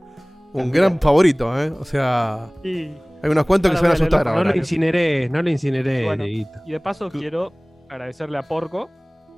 Un gran favorito, ¿eh? O sea. Y- Hay unos cuantos que se van a asustar no, ahora. lo incineré, no lo incineré, Bueno, Dieguito. y de paso quiero agradecerle a Porco,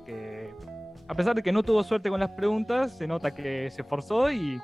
que a pesar de que no tuvo suerte con las preguntas, se nota que se esforzó y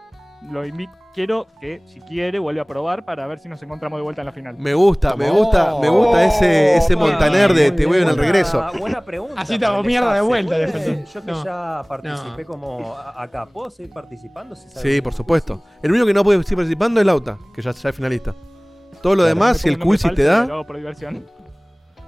lo invi- quiero que, si quiere, vuelva a probar para ver si nos encontramos de vuelta en la final. Me gusta, me gusta, me gusta ese, ese Montaner de te veo en el regreso. Buena pregunta. Así te hago mierda de vuelta. Puede- Yo que No. ya participé No. como acá, ¿puedo seguir participando? Si Sí, por supuesto. El único que no puede seguir participando es Lauta, que ya, ya es finalista. Todo lo Claro, demás, si el quiz te da,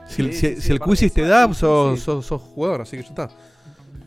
si, Sí, si- sí, si sí, el es te da, sos, sí. sos, sos jugador, así que ya está.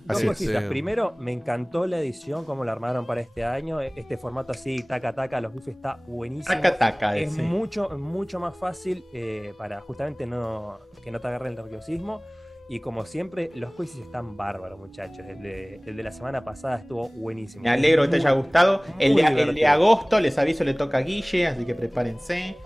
Dos Así es, cositas. Primero, me encantó la edición, como la armaron para este año. Este formato así, taca taca, los bifes está buenísimo. Taca, taca, Es sí. mucho, mucho más fácil eh, para justamente no, que no te agarre el nerviosismo. Y como siempre, los quizzes están bárbaros, muchachos. El de, el de la semana pasada estuvo buenísimo. Me alegro que te haya gustado. El de, el agosto, les aviso, le toca a Guille, así que prepárense.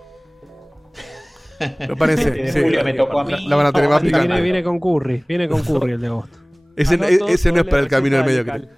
El de sí. julio me tocó a La- mí. la van a tener más Vamos picante. Viene, viene con Curry, viene con Curry el de agosto. Ese, Anoto ese no es para el camino del medio, picante.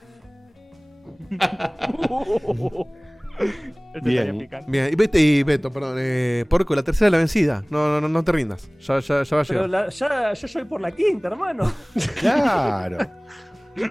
Bien, y, Beto, y Beto, perdón, eh, Porco, la tercera es la vencida. No, no, no, no te rindas. Ya, ya, ya va a Pero llegar. la- ya, yo soy por la quinta, hermano. Claro.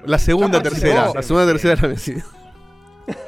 La segunda, tercera. La segunda, tercera es la vencida.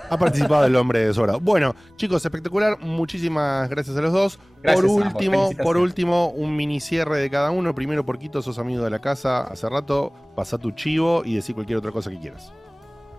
Ha participado el hombre de Sora. Bueno, chicos, espectacular. Muchísimas gracias a los dos. Gracias, por último, por último, un mini cierre de cada uno. Primero, Porquito, sos amigo de la casa hace rato. Pasá tu chivo y decir cualquier otra cosa que quieras.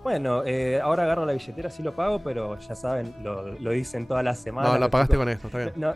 Bueno, eh, ahora agarro la billetera, sí lo pago, pero ya saben, lo, lo dicen todas las semanas. No, la pagaste con esto, está bien. No,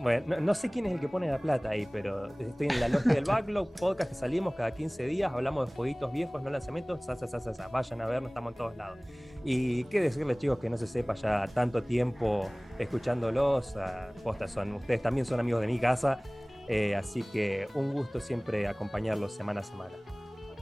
bueno, no, no sé quién es el que pone la plata ahí, pero estoy en la logia del Backlog, podcast que salimos cada 15 días, hablamos de jueguitos viejos, no lanzamientos, sa, sa, sa, sa, sa. vayan a vernos, estamos en todos lados. Y qué decirles chicos que no se sepa ya tanto tiempo escuchándolos, ah, posta, son, ustedes también son amigos de mi casa, eh, así que un gusto siempre acompañarlos semana a semana.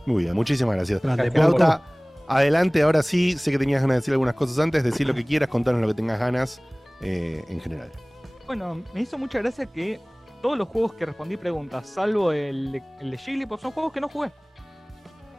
Muy bien, muchísimas gracias. Adelante, ahora sí. Sé que tenías ganas de decir algunas cosas antes. Decir lo que quieras, contarnos lo que tengas ganas eh, en general. Bueno, me hizo mucha gracia que todos los juegos que respondí preguntas, salvo el, de- el de Jigglypuff, son juegos que no jugué.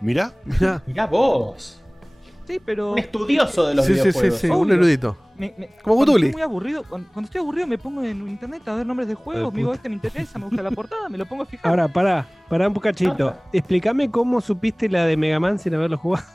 Mirá. Mirá. Mirá vos. Sí, pero. Un estudioso de los Sí, sí, sí, videojuegos. sí, un erudito. Me- me- Como cuando Gutuli. estoy muy aburrido, cuando, cuando estoy aburrido me pongo en internet a ver nombres de juegos, me digo, este me interesa, me gusta la portada, me lo pongo a fijar. Ahora, pará, pará un cachito. Explícame cómo supiste la de Mega Man sin haberlo jugado.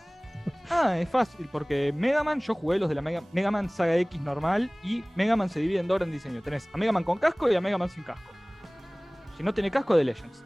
Ah, es fácil, porque Mega Man, yo jugué los de la Mega, Mega Man Saga X normal y Mega Man se divide en dos en diseño. Tenés a Mega Man con casco y a Mega Man sin casco. Si no tiene casco, de Legends.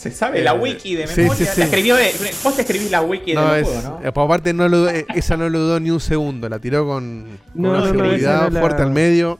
Se sabe la wiki de memoria. sí, sí. La escribió de- vos te escribís la wiki No, del es, juego, ¿no? eh, aparte, no lo, eh, esa no lo dudó ni un segundo. La tiró con, con No, una seguridad la- fuerte al medio.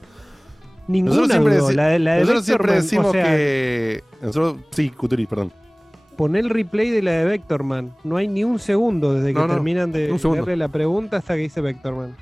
Ninguna Nosotros siempre, dudó. deci- La de- la de nosotros siempre decimos o sea- que. Nosotros, sí, Cuturi, perdón. Poné el replay de la de Vectorman. No hay ni un segundo desde que terminan de darle la pregunta hasta que dice Vectorman.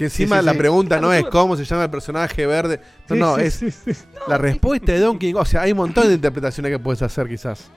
Que encima Sí, sí, la sí. pregunta no es cómo se llama el personaje verde. No, Sí, no, sí, es sí, sí. la respuesta de Donkey Kong. O sea, hay un montón de interpretaciones que puedes hacer quizás.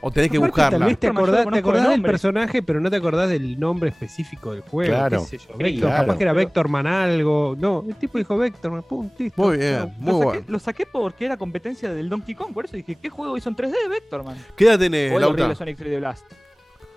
O tenés que Aparte, buscarla. Tal vez te acordás, te del personaje, pero no te acordás del nombre específico del juego. Claro. qué sé yo, Vector, claro. Capaz que era Vectorman algo. No, el tipo dijo Vectorman, pum, listo. Muy bien, muy lo, saqué, bueno. lo saqué porque era competencia del Donkey Kong, por eso dije, ¿qué juego hizo en 3D de Vectorman? ¿Qué edad tenés, Sonic 3D Blast.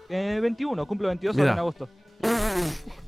Eh, 21, cumplo 22 ahora Mirá. en agosto.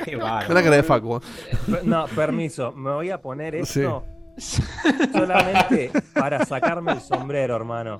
Qué bárbaro. La cara de Facu. No, permiso, me voy a poner Sí. esto solamente para sacarme el sombrero, hermano.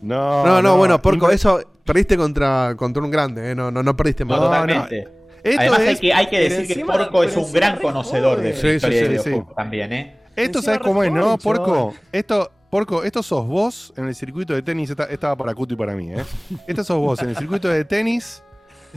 No, No, no, bueno, Porco, eso perdiste contra, contra un grande, ¿eh? no, no, no perdiste No, más. totalmente. Esto Además, es- hay que, hay que decir que Porco es un gran conocedor de Sí, historia sí, de sí, videojuegos sí. también, ¿eh? Esto, ¿sabes cómo es, no, Porco? Esto, Porco, esto sos vos en el circuito de tenis. Esta, estaba para Cuto y para mí, ¿eh? Esto sos vos en el circuito de tenis.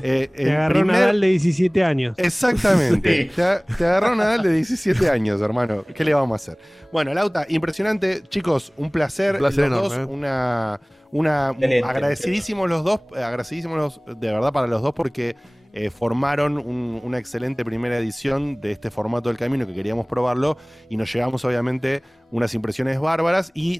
Eh, Te agarró primer- Nadal de 17 años. Exactamente. Sí. Te, te agarró Nadal de 17 años, hermano. ¿Qué le vamos a hacer? Bueno, Lauta, impresionante. Chicos, un placer. Un placer los enorme, dos, ¿eh? Una. una Excelente, agradecidísimos los dos. eh, Agradecidísimos los- de verdad para los dos porque eh, formaron un- una excelente primera edición de este formato del camino que queríamos probarlo y nos llevamos obviamente unas impresiones bárbaras y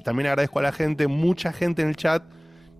también agradezco a la gente, mucha gente en el chat,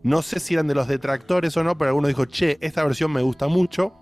no sé si eran de los detractores o no, pero alguno dijo, che, esta versión me gusta mucho.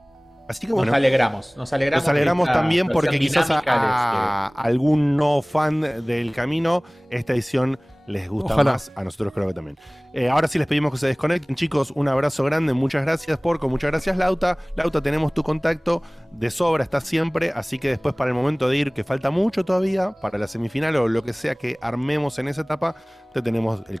Así que bueno, Nos alegramos. Nos alegramos, nos alegramos también porque quizás a, de a algún no fan del camino esta edición les gusta Ojalá. más. A nosotros creo que también. Eh, ahora sí les pedimos que se desconecten, chicos. Un abrazo grande. Muchas gracias, Porco. Muchas gracias, Lauta. Lauta, tenemos tu contacto. De sobra está siempre. Así que después, para el momento de ir, que falta mucho todavía, para la semifinal o lo que sea que armemos en esa etapa, te tenemos el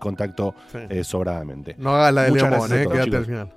contacto Sí. eh, sobradamente. No hagas la de a eh, quédate chicos. al final.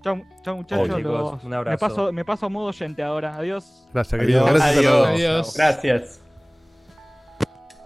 Chau, chau muchachos. Chicos, un abrazo. Me paso, me paso a modo oyente ahora. Adiós. Gracias, querido. Adiós. Gracias. Adiós. Gracias.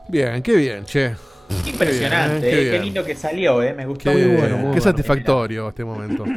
Bien, qué bien, che. Qué impresionante, Qué bien, eh, qué qué, bien. lindo que salió, eh. Me gustó Qué, muy bueno. qué muy bueno. satisfactorio este momento.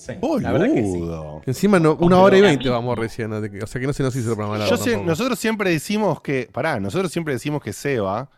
Sí, la verdad que sí. Boludo. Que encima no, una hora y veinte vamos recién. O sea que no se nos hizo el programa Yo sé- nosotros siempre decimos que, pará, nosotros siempre decimos que Seba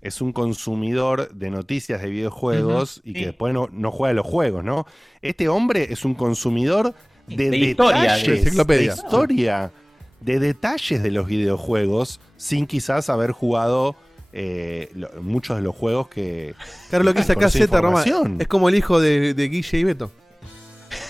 es un consumidor de noticias de videojuegos y que después no, no juega los juegos, ¿no? Este hombre es un consumidor de, De historia, de detalles, enciclopedia. de historia, de detalles de los videojuegos, sin quizás haber jugado eh, lo- muchos de los juegos que. Claro, lo que dice acá Z, Roma, es como el hijo de, de Guille y Beto.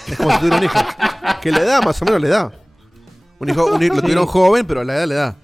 Es como si tuviera un hijo. Que la edad más o menos le da. Un hijo, un hijo- lo tuvieron joven, pero la edad le da.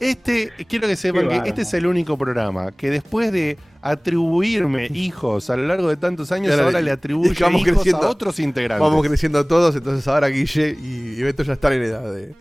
Este, quiero que sepan que este es el único programa que después de atribuirme hijos a lo largo de tantos años, Ahora, le y atribuye que vamos hijos creciendo- a otros integrantes. Vamos creciendo todos, entonces ahora Guille y, y Beto ya están en edad de,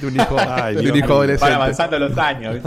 de un hijo, Ay, de un hijo adolescente. Van avanzando los años. de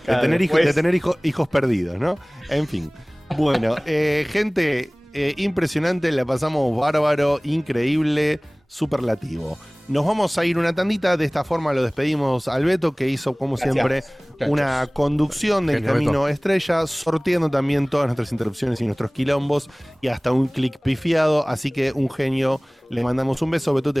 tener, de hijo- hijos perdidos, ¿no? En fin. Bueno, eh, gente, eh, impresionante, la pasamos bárbaro, increíble, superlativo. Nos vamos a ir una tandita, de esta forma lo despedimos al Beto, que hizo, como Gracias, siempre, una conducción del Genio, camino Beto. estrella, sorteando también todas nuestras interrupciones y nuestros quilombos, y hasta un clic pifiado, así que un genio, le mandamos un beso, Betute,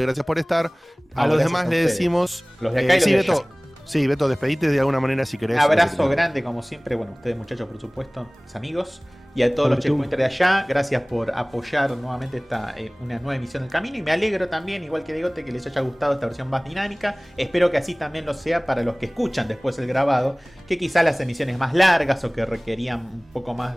gracias por estar. A No, los demás a le decimos... Los de acá y sí, de Beto, sí, Beto, despedite de alguna manera si querés. Abrazo grande, como siempre. Bueno, ustedes, muchachos, por supuesto, mis amigos. Y a todos los checkpointers de allá, gracias por apoyar nuevamente esta eh, una nueva emisión del camino. Y me alegro también, igual que Digote, que les haya gustado esta versión más dinámica. Espero que así también lo sea para los que escuchan después el grabado. Que quizás las emisiones más largas o que requerían un poco más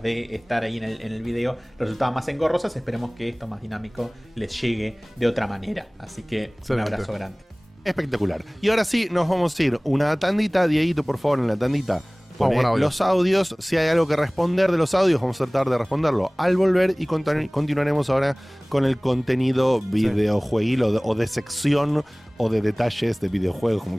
de estar ahí en el, en el video resultaban más engorrosas. Esperemos que esto más dinámico les llegue de otra manera. Así que un abrazo grande. Espectacular. Y ahora sí, nos vamos a ir una tandita. Dieguito, por favor, en la tandita. Poné audio. los audios. Si hay algo que responder de los audios, vamos a tratar de responderlo al volver. Y continuaremos ahora con el contenido videojueguil o de, o de sección o de detalles de videojuegos, como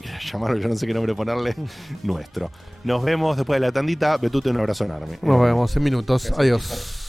quieras llamarlo. Yo no sé qué nombre ponerle. nuestro. Nos vemos después de la tandita. Betute, un abrazo enorme. Nos vemos en minutos. Adiós.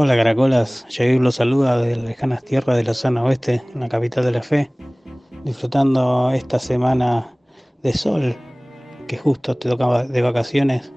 Hola caracolas, Jair los saluda desde lejanas tierras de la zona oeste, en la capital de la fe, disfrutando esta semana de sol, que justo te tocaba de vacaciones.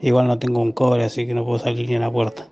Igual no tengo un cobre, así que no puedo salir ni a la puerta.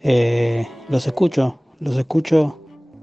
Eh, los escucho, los escucho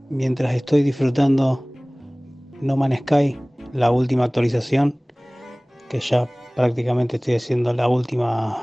mientras estoy disfrutando No Man's Sky, la última actualización, que ya prácticamente estoy haciendo la última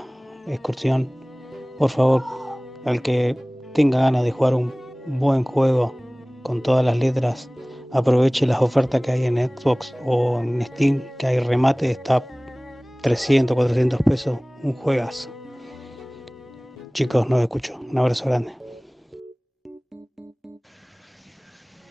excursión. Por favor, al que tenga ganas de jugar un buen juego con todas las letras, aproveche las ofertas que hay en Xbox o en Steam, que hay remate, está 300, 400 pesos, un juegazo. Chicos, no escucho. Un abrazo grande.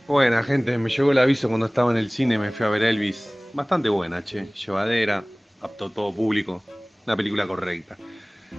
Buena gente, me llegó el aviso cuando estaba en el cine, me fui a ver Elvis. Bastante buena, che, llevadera, apto todo público, una película correcta.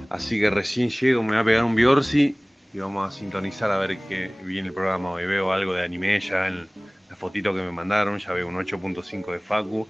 Así que recién llego, me voy a pegar un Biorsi y vamos a sintonizar a ver qué viene el programa hoy. Veo algo de anime ya en la fotito que me mandaron, ya veo un 8.5 de Facu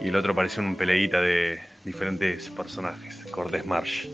y el otro parece un peleita de diferentes personajes, Cortés Marsh.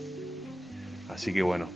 Así que bueno,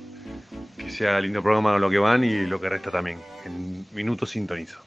que sea lindo programa lo que van y lo que resta también. En minutos sintonizo.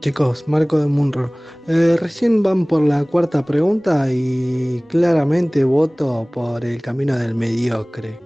Chicos, Marco de Munro. Eh, recién van por la cuarta pregunta y claramente voto por el camino del mediocre.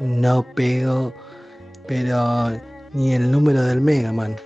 No pego, pero ni el número del Mega Man.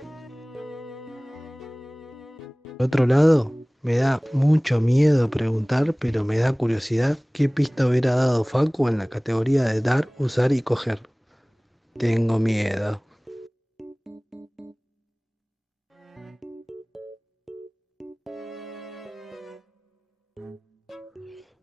Por otro lado, me da mucho miedo preguntar, pero me da curiosidad qué pista hubiera dado Facu en la categoría de dar, usar y coger. Tengo miedo.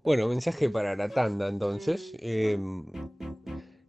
Bueno, mensaje para la tanda entonces. Em,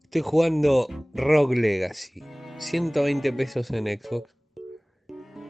estoy jugando Rogue Legacy. 120 pesos en Xbox.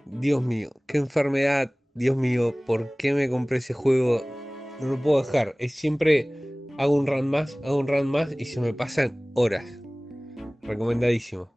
Dios mío, qué enfermedad. Dios mío, ¿por qué me compré ese juego? No lo puedo dejar. Es siempre hago un run más, hago un run más y se me pasan horas. Recomendadísimo.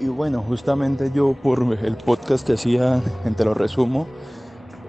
Y bueno, justamente yo por el podcast que hacía, te lo resumo,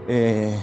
eh,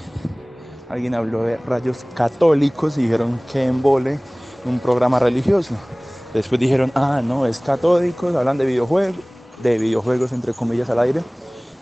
alguien habló de rayos católicos y dijeron que embole un programa religioso. Después dijeron, ah, no, es católicos, hablan de videojuegos, de videojuegos entre comillas al aire.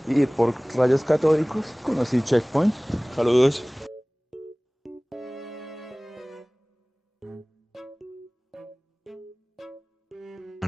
Y por rayos católicos conocí Checkpoint. Saludos.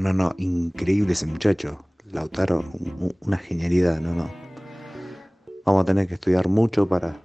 No, no, increíble ese muchacho. Lautaro, un- un- una genialidad, no, no. Vamos a tener que estudiar mucho para,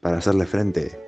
para hacerle frente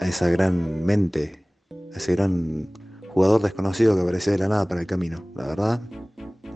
a esa gran mente, a ese gran jugador desconocido que apareció de la nada para el camino. La verdad,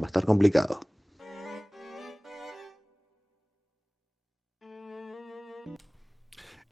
va a estar complicado.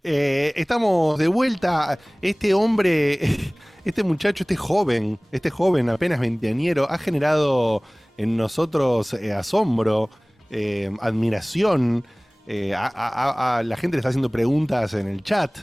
Eh, estamos de vuelta. Este hombre, este muchacho, este joven, este joven apenas veinteañero, ha generado en nosotros eh, asombro, eh, admiración. eh, a, a- a- la gente le está haciendo preguntas en el chat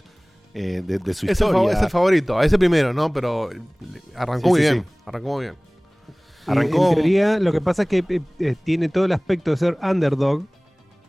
eh, de, de su Es el, historia. fav- es el favorito, a ese primero, ¿no? Pero arrancó Sí, muy sí, bien. sí. Arrancó muy bien. Arrancó- En teoría, lo que pasa es que tiene todo el aspecto de ser underdog,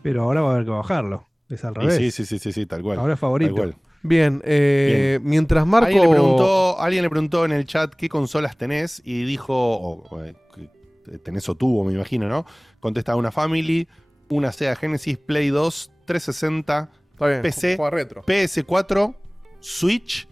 pero ahora va a haber que bajarlo. Es al revés. sí, sí, sí, sí, sí, tal cual. Ahora es favorito. Tal cual. Bien, eh, mientras Marco. Alguien le, preguntó, alguien le preguntó en el chat qué consolas tenés y dijo, o, o, eh, tenés o tuvo, me imagino, ¿no? Contesta una Family, una Sega Genesis, Play 2, 360, Está bien, PC, retro. PS4, Switch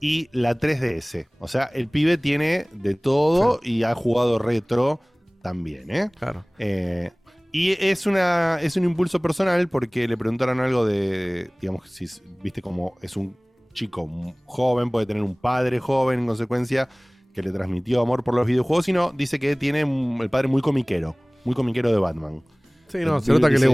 y la 3DS. O sea, el pibe tiene de todo y ha jugado retro también, ¿eh? Claro. Eh, y es, una, es un impulso personal porque le preguntaron algo de, digamos, si viste como es un chico joven, puede tener un padre joven en consecuencia, que le transmitió amor por los videojuegos, sino dice que tiene un- el padre muy comiquero, muy comiquero de Batman. Sí, no, se nota que dice- le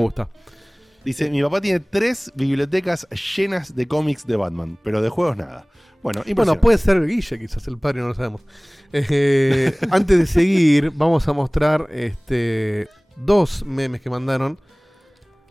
gusta. Dice, mi papá tiene tres bibliotecas llenas de cómics de Batman, pero de juegos nada. Bueno, Bueno, puede ser Guille, quizás el padre, no lo sabemos. Eh, antes de seguir, vamos a mostrar este, dos memes que mandaron.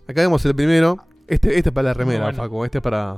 Acá vemos el primero. Este, este es para la remera, bueno. Facu. Este es para,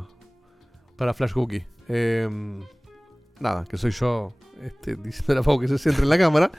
para Flash Cookie. Eh, nada, que soy yo este, diciendo a Facu que se centre en la cámara.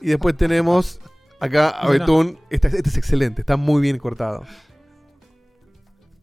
Y después tenemos acá a. Betún. Este, este es excelente, está muy bien cortado.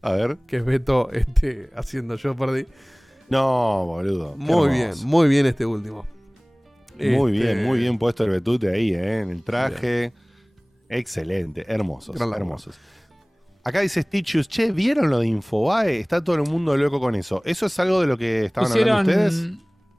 A ver. Que es Beto este, haciendo yo perdí. No, boludo. Muy bien, muy bien este último. Muy Este, bien, muy bien puesto el betute ahí, ¿eh? En el traje. Excelente, hermosos, hermosos. Acá dice Stitchus, che, ¿vieron lo de Infobae? Está todo el mundo loco con eso. ¿Eso es algo de lo que estaban pusieron. hablando ustedes?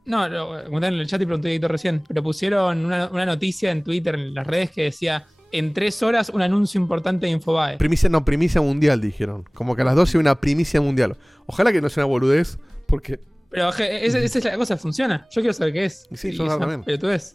No, lo comentaron en el chat y pregunté a Edito recién, pero pusieron una, una noticia en Twitter, en las redes, que decía: en tres horas un anuncio importante de Infobae. Primicia, no, primicia mundial, dijeron. Como que a las 12 una primicia mundial. Ojalá que no sea una boludez, porque. Pero je, esa, esa es la cosa, funciona. Yo quiero saber qué es. Sí, Y yo es una también. pelotudez.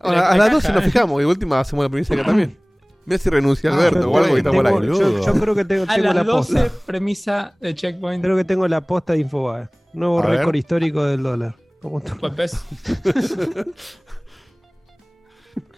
Ahora, a la las 12 caja, nos fijamos y última hacemos la primicia acá también. Mira si renuncia Ah, Alberto o algo y está por tengo- ahí. yo, yo creo que tengo, A tengo las la 12, posta. premisa de Checkpoint. Creo que tengo la posta de Infobae. Nuevo récord histórico del dólar. ¿Cómo está?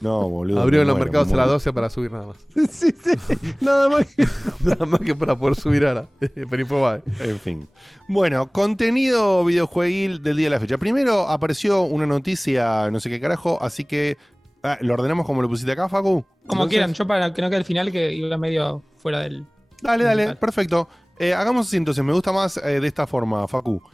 No, boludo. Abrieron los muero, mercados me a las muero. 12 para subir nada más. sí, sí. Nada más que. Nada más que para poder subir ahora. Pero. En fin. Bueno, contenido videojueguil del día de la fecha. Primero apareció una noticia, no sé qué carajo, así que. ah, ¿Lo ordenamos como lo pusiste acá, Facu? Como Entonces- quieran, yo para que no quede el final que iba medio fuera del. Dale, dale, perfecto. Eh, hagamos así entonces, me gusta más eh, de esta forma, Facu.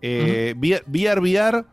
Eh, VR, VR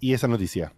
y esa noticia.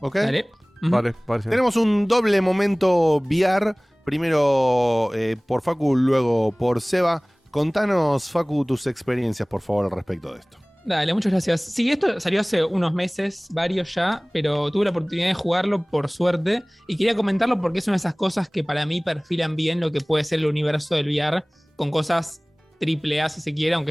¿Ok? Dale. Ujú. Vale, parece. Tenemos un doble momento VR. Primero eh, por Facu, luego por Seba. Contanos, Facu, tus experiencias, por favor, al respecto de esto. Dale, muchas gracias. Sí, esto salió hace unos meses, varios ya, pero tuve la oportunidad de jugarlo por suerte y quería comentarlo porque es una de esas cosas que para mí perfilan bien lo que puede ser el universo del VR con cosas triple A si se quiere, aunque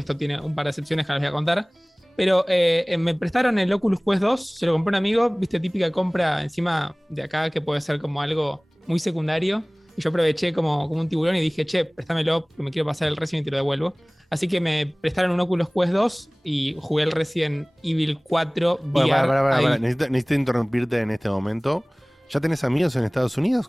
esto tiene un par de excepciones que ahora les voy a contar. Pero eh, eh, me prestaron el Oculus Quest 2, se lo compré a un amigo, viste, típica compra encima de acá que puede ser como algo muy secundario. Y yo aproveché como, como un tiburón y dije, che, préstamelo, porque me quiero pasar el Resident y te lo devuelvo. Así que me prestaron un Oculus Quest 2 y jugué el Resident Evil 4 VR. Bueno, para, para, para, ahí. para. Necesito, necesito interrumpirte en este momento. ¿Ya tenés amigos en Estados Unidos?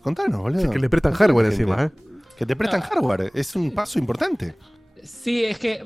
Contanos, boludo. Sí, que le prestan hardware encima, ¿eh? Que te prestan No. hardware. Es un paso importante. Sí, es que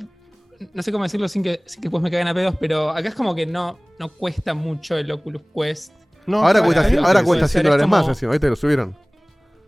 no sé cómo decirlo sin que, sin que después me caigan a pedos, pero acá es como que no, no cuesta mucho el Oculus Quest. No, ahora cuesta, mí ahora cuesta ser, 100 es dólares más encima. Ahorita lo subieron.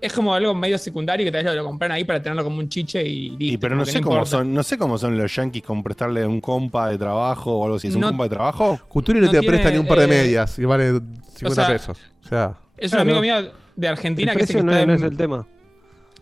Es como algo medio secundario que tal vez lo, compran ahí para tenerlo como un chiche y listo. Y pero no sé cómo importa. son, no sé cómo son los yankees con prestarle un compa de trabajo o algo así. ¿Es un compa de trabajo? Cuturi no, No te tiene, presta ni un par de eh, medias y vale 50 sea, pesos. O sea, Es un amigo mío de Argentina El que, que no, está es- no en- es el tema.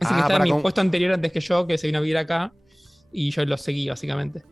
Es el Ah, está en mi con- puesto anterior antes que yo, que se vino a vivir acá. Y yo lo seguí, básicamente.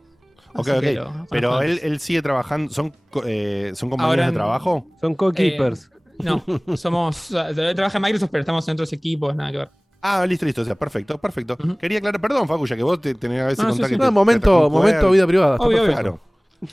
Ok, ok. que lo- Pero él, él sigue trabajando. ¿Son, eh, ¿son compañeros Ahora de trabajo? Son co-keepers. No, somos. trabaja en Microsoft, pero estamos en otros equipos, nada que ver. Ah, listo, listo. O sea, perfecto, perfecto. Quería aclarar, perdón, Facu, ya que vos te tenés a veces No, contar sí, que sí. te- no, te momento, un momento vida privada. Obvio, obvio. Claro.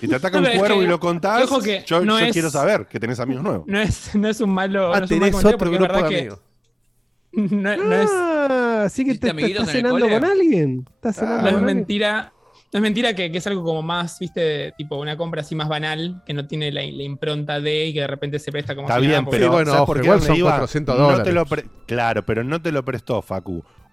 Si te ataca No, un es cuervo que- y lo contás, ojo que yo, no yo es- quiero saber que tenés amigos nuevos. No es, no es un malo. Ah, no es un mal tenés otro grupo de que amigos. No, no es, Ah, así que ¿Hiciste te, te- estás cenando con alguien. Estás cenando no es con alguien. mentira No es mentira que, que es algo como más, viste, tipo una compra así más banal, que no tiene la, la impronta de y que de repente se presta como Está si nada, bien, porque- pero bueno, ¿sabes ojo, igual son iba? 400 No te dólares. lo claro, pero no te lo prestó, Facu,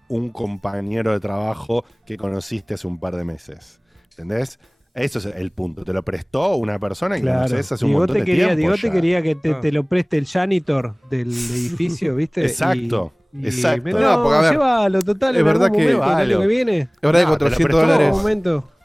un compañero de trabajo que conociste hace un par de meses. ¿Entendés? Eso es el punto. Te lo prestó una persona que Claro. conoces hace un montón de quería, tiempo. Digote ya. quería que te, Ah. te lo preste el janitor del edificio, ¿viste? Exacto, Y- y- exacto. pero No, porque, a ver, llévalo, total, es verdad que- momento, el año Vale. que viene. Es verdad que No, te lo 400 prestó. dólares.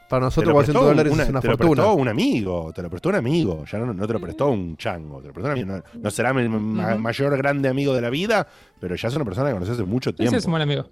Para Te nosotros lo 400 prestó dólares una- es una te lo fortuna. prestó un amigo, te lo prestó un amigo, ya no, no te lo prestó un chango, te lo prestó un amigo. No, no será mi ma- mayor grande amigo de la vida, pero ya es una persona que conoces hace mucho tiempo. Ese es un buen amigo.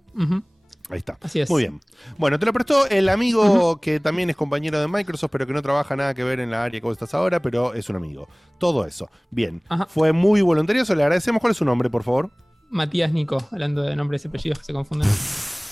Ahí está. Así es. Muy bien. Bueno, te lo prestó el amigo que también es compañero de Microsoft, pero que no trabaja nada que ver en la área que vos estás ahora, pero es un amigo. Todo eso. Bien. Ajá. Fue muy voluntarioso, le agradecemos. ¿Cuál es su nombre, por favor? Matías Nico, hablando de nombres y apellidos que se confunden.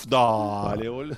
Dale, boludo.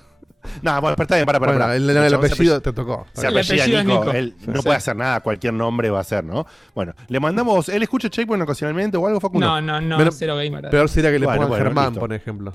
No, bueno, pero está bien, para, para. Bueno, para. el- el se apellido apell- te tocó. Se El apellida Nico. Nico. Él Sí. no Sí. puede hacer nada, cualquier nombre va a ser, ¿no? Bueno, le mandamos. ¿Él escucha Checkpoint ocasionalmente o algo, Facundo? No, no, no, Pero- cero gamer. Peor sería que le Bueno, pongan bueno, Germán, listo. por ejemplo.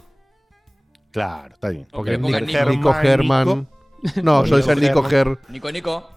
Claro, está bien. Porque pongan Nico, Nico. Nico Germán. Nico. No, yo decía Nico Nico Ger. Nico, Nico.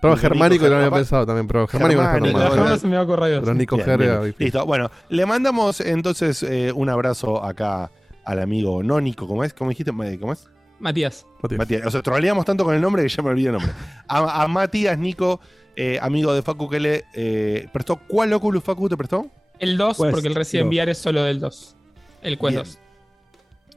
Pero Nico germánico no lo había Germán. pensado también, pero germánico no está Germánico, mal. Germán se me va a correr. Pero Nico Bien, Ger bien. era difícil. Listo. Bueno, le mandamos entonces eh, un abrazo acá al amigo no Nico, ¿cómo es? ¿Cómo dijiste? ¿Cómo es? Matías. Matías. Matías. O sea, troleamos tanto con el nombre que ya me olvidé el nombre. A, a Matías Nico, eh, amigo de Facu que le eh, prestó. ¿Cuál Oculus Facu te prestó? El 2, Quest porque el Resident 2. VR es solo del 2. El Quest Bien. 2.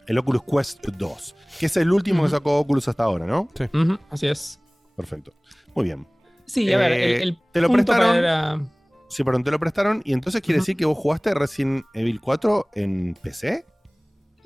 El Oculus Quest 2. Que es el último que sacó Oculus hasta ahora, ¿no? Sí. Así es. Perfecto. Muy bien. Sí, a ver, el, Eh, el ¿te lo punto prestaron? ver a- Sí, perdón, te lo prestaron. Y entonces quiere decir que vos jugaste Resident Evil 4 en PC.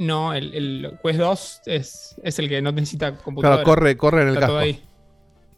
No, el, el Quest 2 es, es el que no necesita computadora. Claro, corre, corre en el Está todo casco. ahí.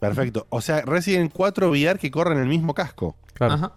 Perfecto. O sea, Resident 4 VR que corre en el mismo casco. Claro. Ajá.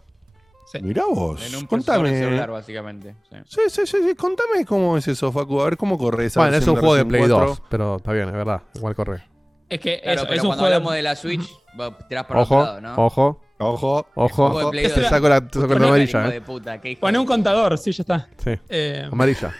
Sí. Mirá vos. En un contame. celular, básicamente. Sí. Sí, sí, sí, sí, Contame cómo es eso, Facu. A ver cómo corre esa Bueno, es un juego de Play 4. 2, pero está bien, es verdad. Igual corre. Es que Claro, eso, pero es un cuando juego. hablamos de la Switch, va, tirás para Ojo, otro lado, ¿no? ojo, Ojo. ojo. Te 2. saco la, te saco la amarilla, eh. puta, de un contador, sí, ya está. Sí. Eh, Amarilla.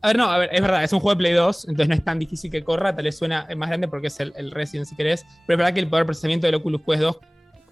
a ver, no, a ver, es verdad, es un juego de Play 2, entonces no es tan difícil que corra, tal vez suena más grande porque es el, el Resident si querés, pero es verdad que el poder de procesamiento del Oculus Quest 2 eh,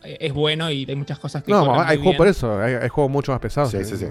es bueno y hay muchas cosas que No, hay muy juegos por eso, hay, hay juegos mucho más pesados. Sí, sí, sí.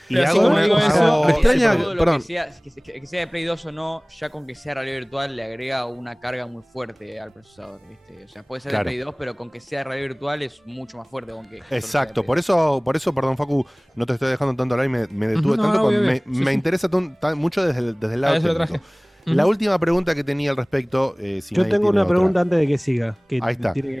Y Pero así hago como una- digo hago- eso, Me extraña- perdón. Que sea, que, que- que sea de Play 2 o no, ya con que sea realidad virtual le agrega una carga muy fuerte al procesador. ¿viste? O sea, puede ser Claro. de Play 2, pero con que sea realidad virtual es mucho más fuerte. Con que Exacto, por eso, por eso, perdón, Facu, no te estoy dejando tanto hablar y me, me detuve no, tanto no, porque obvio, me. Sí, me sí. interesa tan- mucho desde el, desde el Ah, lado lo traje. La última pregunta que tenía al respecto, eh, si Yo tengo una otra. pregunta antes de que siga, que Ahí está. tiene que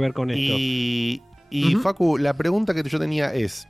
ver con esto. Y, y. Facu, la pregunta que yo tenía es,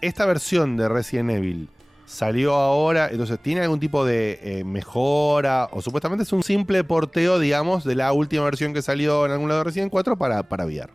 ¿esta versión de Resident Evil salió ahora? Entonces, ¿tiene algún tipo de eh, mejora? O supuestamente es un simple porteo, digamos, de la última versión que salió en algún lado de Resident 4 para, para VR.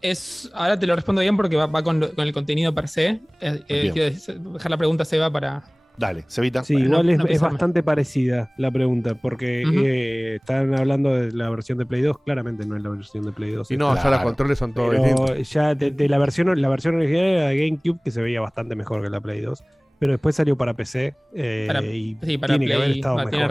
Es, ahora te lo respondo bien porque va, va con, lo- con el contenido per se. Eh, eh, quiero dejar la pregunta a Seba para. Dale, Cevita. Sí, igual no- es, no es bastante parecida la pregunta, porque Ujú. eh, están hablando de la versión de Play 2, claramente no es la versión de Play 2. Y no, ya Claro. los controles son todos distintos. ya de, de la versión la versión original era de GameCube que se veía bastante mejor que la Play 2, pero después salió para PC eh, Para- y Sí, para tiene que haber Play. estado va, tiene mejor.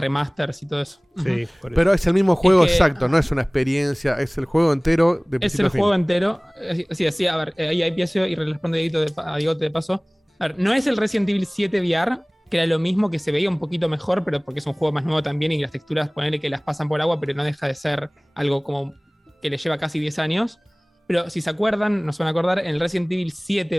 remasters y todo eso. Sí, por eso. Pero es el mismo juego que- exacto, no es una experiencia, es el juego entero de Es el juego entero. Eh, Sí, así, a ver, eh, ahí ahí empiezo y le respondo a Diegote de paso. A ver, no es el Resident Evil 7 VR, que era lo mismo, que se veía un poquito mejor, pero porque es un juego más nuevo también y las texturas, ponerle que las pasan por agua, pero no deja de ser algo como que le lleva casi 10 años. Pero si se acuerdan, nos van a acordar, en el Resident Evil 7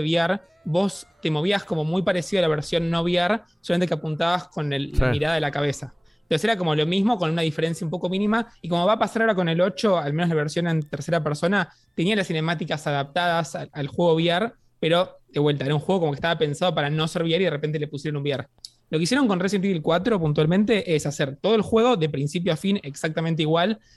VR, vos te movías como muy parecido a la versión no VR, solamente que apuntabas con el- la mirada de la cabeza. Entonces era como lo mismo, con una diferencia un poco mínima. Y como va a pasar ahora con el 8, al menos la versión en tercera persona, tenía las cinemáticas adaptadas al, al juego VR, pero de vuelta, era un juego como que estaba pensado para no ser VR y de repente le pusieron un VR. Lo que hicieron con Resident Evil 4 puntualmente es hacer todo el juego de principio a fin exactamente igual,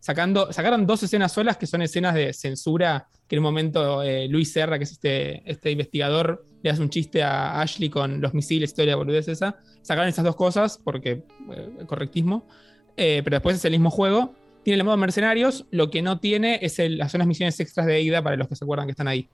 sacando, sacaron dos escenas solas que son escenas de censura, que en un momento eh, Luis Serra, que es este, este investigador, le hace un chiste a Ashley con los misiles toda la boludez esa. Sacaron esas dos cosas porque eh, correctismo, eh, pero después es el mismo juego. Tiene el modo mercenarios, lo que no tiene es el- las misiones extras de ida para los que se acuerdan que están ahí.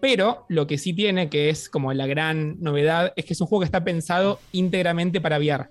Pero lo que sí tiene, que es como la gran novedad, es que es un juego que está pensado íntegramente para VR.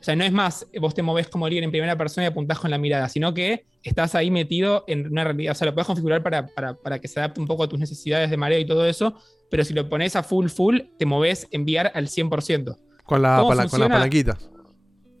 sea, no es más, vos te movés como líder en primera persona y apuntás con la mirada, sino que estás ahí metido en una realidad. O sea, lo puedes configurar para, para- para que se adapte un poco a tus necesidades de mareo y todo eso, pero si lo pones a full full, te movés enviar al 100%. Con, la, ¿Cómo pala- con las palanquitas.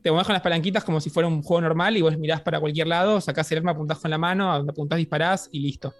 Te mueves con las palanquitas como si fuera un juego normal y vos mirás para cualquier lado, sacás el arma, apuntás con la mano, apuntás disparás y listo.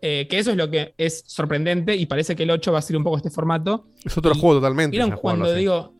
Eh, que eso es lo que es sorprendente y parece que el 8 va a ser un poco este formato. Es otro Y- juego totalmente. ¿Vieron ya jugarlo cuando digo,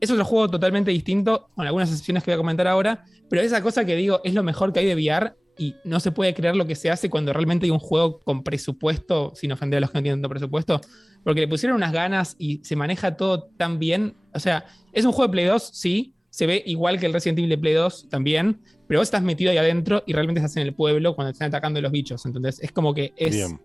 es otro juego totalmente distinto, con algunas excepciones que voy a comentar ahora, pero esa cosa que digo es lo mejor que hay de VR y no se puede creer lo que se hace cuando realmente hay un juego con presupuesto, sin ofender a los que no tienen tanto presupuesto, porque le pusieron unas ganas y se maneja todo tan bien. O sea, es un juego de Play 2, sí, se ve igual que el Resident Evil de Play 2 también, pero vos estás metido ahí adentro y realmente estás en el pueblo cuando te están atacando los bichos. Entonces es como que es Bien.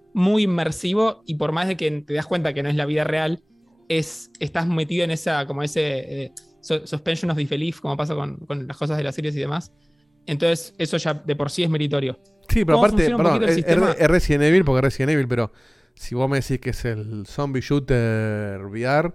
muy inmersivo y por más de que te das cuenta que no es la vida real, es, estás metido en esa, como ese eh, su- suspension of disbelief, como pasa con, con las cosas de las series y demás. Entonces, eso ya de por sí es meritorio. Sí, pero ¿Cómo aparte, perdón, es Resident Evil porque es Resident Evil, pero si vos me decís que es el zombie shooter VR,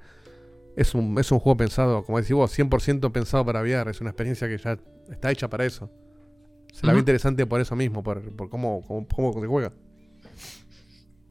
es un, es un juego pensado, como decís vos, 100% pensado para VR. Es una experiencia que ya está hecha para eso. Se la ve interesante por eso mismo, por, por cómo, cómo, cómo se juega.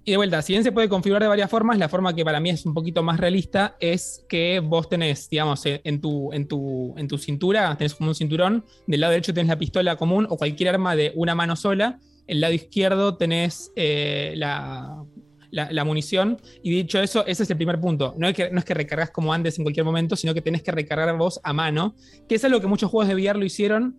Y de vuelta, si bien se puede configurar de varias formas, la forma que para mí es un poquito más realista es que vos tenés, digamos, eh, en tu, en tu, en tu cintura, tenés como un cinturón, del lado derecho tenés la pistola común o cualquier arma de una mano sola, el lado izquierdo tenés eh, la, la, munición, y dicho eso, ese es el primer punto. No es, que, no es que recargas como antes en cualquier momento, sino que tenés que recargar vos a mano, que es algo que muchos juegos de VR lo hicieron,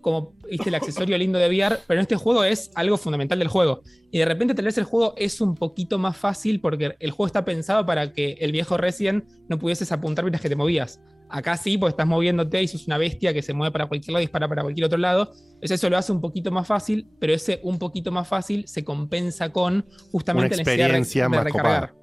como viste el accesorio lindo de VR, pero en este juego es algo fundamental del juego. Y de repente tal vez el juego es un poquito más fácil porque el juego está pensado para que el viejo Resident no pudieses apuntar mientras que te movías. Acá sí, porque estás moviéndote y sos una bestia que se mueve para cualquier lado y dispara para cualquier otro lado. Entonces eso lo hace un poquito más fácil, pero ese un poquito más fácil se compensa con justamente Una la necesidad de re- experiencia de más recargar.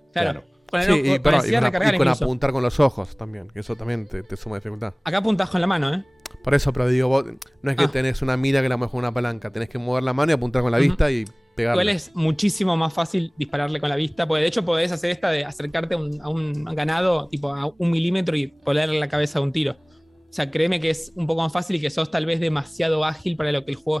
Claro. Con, Sí, y, y y apuntar con los ojos también, que eso también te, te suma dificultad. Acá apuntás con la mano, ¿eh? Por eso, pero digo, vos, no es que Ah. tenés una mira que la mueves con una palanca, tenés que mover la mano y apuntar con la vista y pegarle. Igual es muchísimo más fácil dispararle con la vista, porque de hecho podés hacer esta de acercarte a un, a un ganado tipo a un milímetro y ponerle la cabeza de un tiro. O sea, créeme que es un poco más fácil y que sos tal vez demasiado ágil para lo que el juego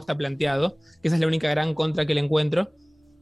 está planteado, que esa es la única gran contra que le encuentro.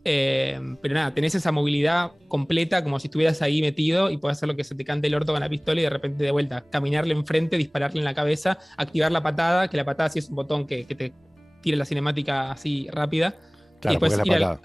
Eh, pero nada, tenés esa movilidad completa como si estuvieras ahí metido y podés hacer lo que se te cante el orto con la pistola y de repente de vuelta, caminarle enfrente, dispararle en la cabeza, activar la patada, que la patada sí es un botón que, que te tire la cinemática así rápida. Claro, y después porque es ir la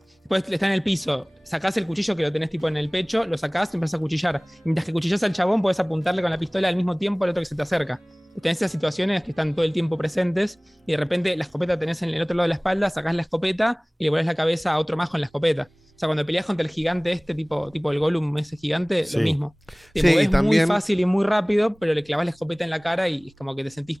Después está en el piso, sacás el cuchillo que lo tenés tipo en el pecho, lo sacás y empezás a cuchillar. Mientras que cuchillas al chabón, podés apuntarle con la pistola al mismo tiempo al otro que se te acerca. Tenés esas situaciones que están todo el tiempo presentes y de repente la escopeta tenés en el otro lado de la espalda, sacás la escopeta y le pones la cabeza a otro más con la escopeta. O sea, cuando peleas contra el gigante este, tipo, tipo el Gollum, ese gigante, Sí. lo mismo. Te Sí, y movés también- muy fácil y muy rápido, pero le clavas la escopeta en la cara y es como que te sentís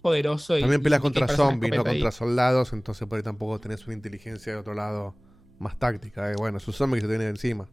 poderoso. y- También peleas contra zombies, no ahí. contra soldados, entonces por ahí tampoco tenés una inteligencia de otro lado más táctica. eh. Bueno, sus zombies que se tienen encima.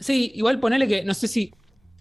Sí, igual ponele que, no sé si,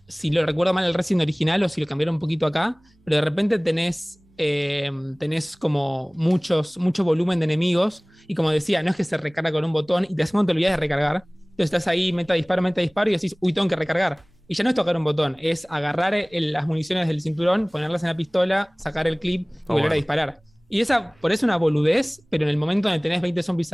si lo recuerdo mal el Resident original o si lo cambiaron un poquito acá, pero de repente tenés, eh, tenés como muchos, mucho volumen de enemigos y como decía, no es que se recarga con un botón y te hace un momento te olvidas de recargar. Entonces estás ahí, meta disparo, meta disparo y decís, uy, tengo que recargar. Y ya no es tocar un botón, es agarrar el- las municiones del cinturón, ponerlas en la pistola, sacar el clip y volver bueno. a disparar. Y esa, por eso una boludez, pero en el momento donde tenés 20 zombies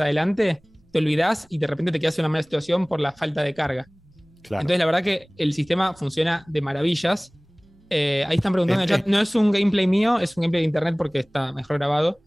adelante, te olvidás y de repente te quedas en una mala situación por la falta de carga. Claro. Entonces, la verdad que el sistema funciona de maravillas. Eh, ahí están preguntando en el chat. No es un gameplay mío, es un gameplay de internet porque está mejor grabado.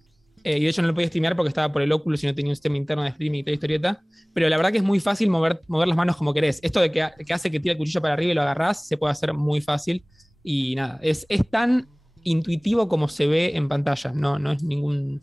Eh, y de hecho no lo podía streamear porque estaba por el Oculus y no tenía un sistema interno de streaming y toda la historieta. Pero la verdad que es muy fácil mover, mover las manos como querés. Esto de que, ha- que hace que tire el cuchillo para arriba y lo agarrás, se puede hacer muy fácil. Y nada, es, es tan intuitivo como se ve en pantalla. No, no es ningún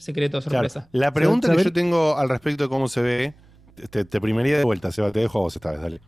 secreto Claro. sorpresa. La pregunta que yo tengo al respecto de cómo se ve, te, te primería de vuelta, Seba, te dejo a vos esta vez, dale.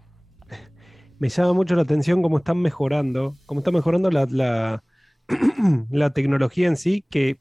Me llama mucho la atención cómo están mejorando, cómo está mejorando la, la, la tecnología en sí, que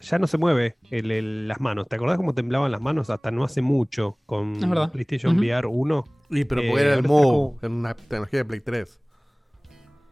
ya no se mueve el- el- las manos. ¿Te acordás cómo temblaban las manos hasta no hace mucho con. PlayStation Ujú. VR 1? Y pero Eh, porque era el Move, como- en una tecnología de Play 3.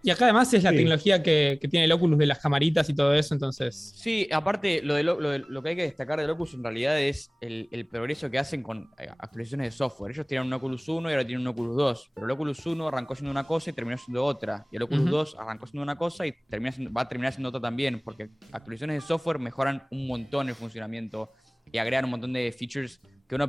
Y acá además es la Sí. tecnología que, que tiene el Oculus de las camaritas y todo eso, entonces. Sí, aparte, lo, de lo, lo de- lo que hay que destacar del Oculus en realidad es el, el progreso que hacen con eh, actualizaciones de software. Ellos tenían un Oculus 1 y ahora tienen un Oculus 2. Pero el Oculus 1 arrancó siendo una cosa y terminó siendo otra. Y el Oculus Ujú. 2 arrancó siendo una cosa y termina siendo- va a terminar siendo otra también. Porque actualizaciones de software mejoran un montón el funcionamiento y agregan un montón de features que uno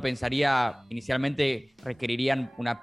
pensaría inicialmente requerirían una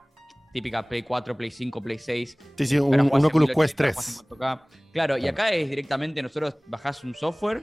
típica Play 4, Play 5, Play 6. Sí, sí, un- un Oculus 1080, Quest 3. jugar en 4K. Claro, y acá es directamente nosotros bajás un software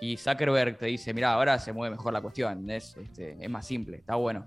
y Zuckerberg te dice, mira, ahora se mueve mejor la cuestión, es, este, es más simple, está bueno.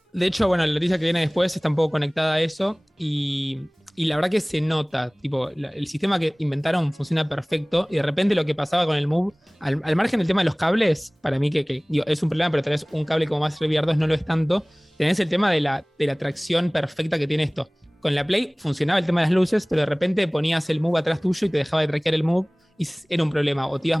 De hecho, bueno, la noticia que viene después está un poco conectada a eso y, y la verdad que se nota, tipo, el sistema que inventaron funciona perfecto y de repente lo que pasaba con el Move, al, al margen del tema de los cables, para mí que, que, es un problema, pero tenés un cable como Master VR 2 no lo es tanto, tenés el tema de la, de la tracción perfecta que tiene esto. Con la Play funcionaba el tema de las luces, pero de repente ponías el Move atrás tuyo y te dejaba de traquear el Move y era un problema, o te ibas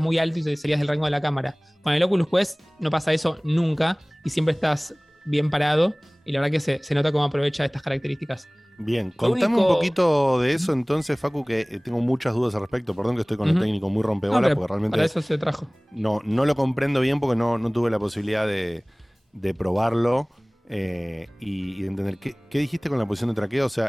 muy alto y te salías del rango de la cámara. Con el Oculus Quest no pasa eso nunca y siempre estás bien parado y la verdad que se, se nota cómo aprovecha estas características. Bien, contame único- un poquito de eso entonces, Facu, que eh, tengo muchas dudas al respecto. Perdón que estoy con Ujú. el técnico muy No, pero porque realmente para eso se trajo. no, no lo comprendo bien porque no, no tuve la posibilidad de, de probarlo eh, y, de entender. ¿Qué, qué dijiste con la posición de traqueo? O sea,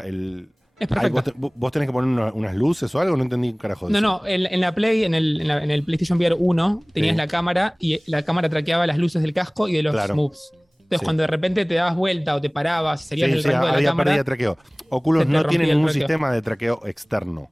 el. Es vos, te- vos- vos tenés que poner una- unas luces o algo, no entendí un carajo de No, eso. no, en, en la Play, en el, en la- en el PlayStation VR 1, tenías Sí. la cámara y la cámara traqueaba las luces del casco y de los Claro. moves. Entonces, Sí. cuando de repente te dabas vuelta o te parabas y salías Sí, del sí, rango de la había cámara, pérdida de traqueo. Oculus no tiene el ningún traqueo. sistema de traqueo externo.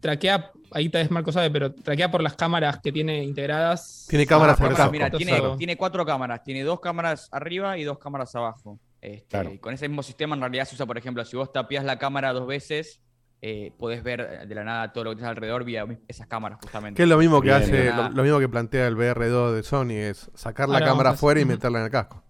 traquea, ahí tal vez Marco sabe, pero traquea por las cámaras que tiene integradas. Tiene cámaras Ah, el por casco. Mira, Entonces, tiene, tiene cuatro cámaras, tiene dos cámaras arriba y dos cámaras abajo. Este, Claro. y Con ese mismo sistema en realidad se usa, por ejemplo, si vos tapias la cámara dos veces, eh, podés ver de la nada todo lo que tienes alrededor vía esas cámaras justamente. Que es lo mismo que Bien. hace, lo, mismo que plantea el VR2 de Sony, es sacar la Ahora cámara afuera y meterla en el casco.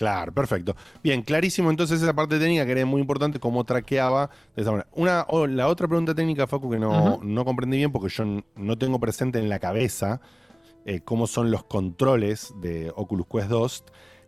Claro, perfecto. Bien, clarísimo entonces esa parte técnica que era muy importante, cómo traqueaba de esa manera. Una, o la otra pregunta técnica, Facu, que no, no comprendí bien porque yo no tengo presente en la cabeza eh, cómo son los controles de Oculus Quest 2.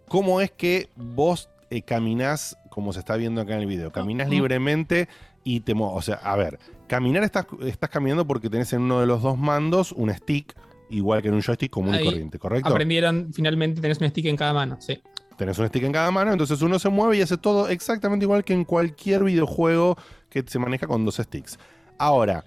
¿Cómo es que vos eh, caminás, como se está viendo acá en el video, caminás libremente y te O sea, a ver, caminar estás, estás caminando porque tenés en uno de los dos mandos un stick, igual que en un joystick común y corriente, ¿correcto? Aprendieron, finalmente tenés un stick en cada mano, sí. Tenés un stick en cada mano, entonces uno se mueve y hace todo exactamente igual que en cualquier videojuego que se maneja con dos sticks. Ahora,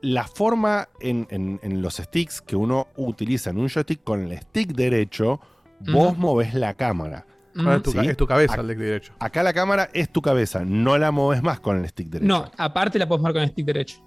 la forma en, en- en los sticks que uno utiliza en un joystick con el stick derecho, vos Ujú. movés la cámara. Ahora es, tu, ¿Sí? ca- es tu cabeza Ac- el de derecho. Acá la cámara es tu cabeza, no la moves más con el stick derecho. No, aparte la podés mover con el stick derecho.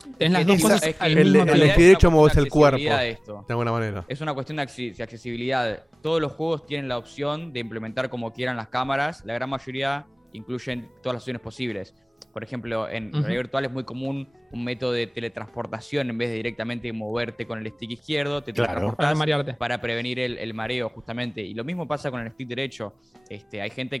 Tenés las dos cosas el- El, en derecho una mueves el cuerpo. de esto. De alguna manera. Es una cuestión de accesibilidad. Todos los juegos tienen la opción de implementar como quieran las cámaras. La gran mayoría incluyen todas las opciones posibles. Por ejemplo, en realidad virtual es muy común un método de teletransportación en vez de directamente moverte con el stick izquierdo, te Claro. Para marearte. prevenir el, el mareo justamente. Y lo mismo pasa con el stick derecho. Este, hay gente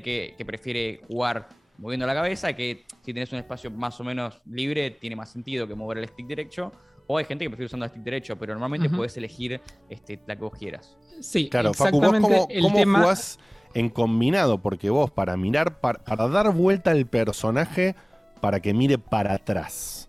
que, que prefiere jugar moviendo la cabeza, que si tenés un espacio más o menos libre, tiene más sentido que mover el stick derecho. O hay gente que prefiere usando el stick derecho, pero normalmente Ujú. podés elegir este, la que vos quieras. Sí, Claro, Facu, vos exactamente. cómo, el cómo tema, jugás en combinado, porque vos para mirar, para, para dar vuelta al personaje, para que mire para atrás.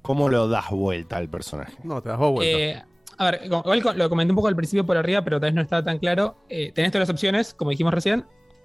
¿Cómo lo das vuelta al personaje? No, te das vos vuelta. Eh, a ver, igual lo comenté un poco al principio por arriba, pero tal vez no estaba tan claro. Eh, tenés todas las opciones, como dijimos recién,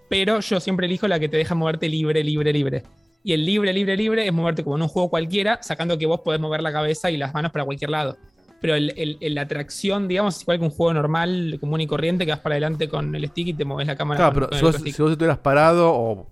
pero yo siempre elijo la que te deja moverte libre, libre, libre. Y el libre, libre, libre es moverte como en un juego cualquiera, sacando que vos podés mover la cabeza y las manos para cualquier lado. Pero el- el- el- la atracción, digamos, es igual que un juego normal, común y corriente, que vas para adelante con el stick y te moves la cámara. Claro, con- pero con si vos, si vos estuvieras parado o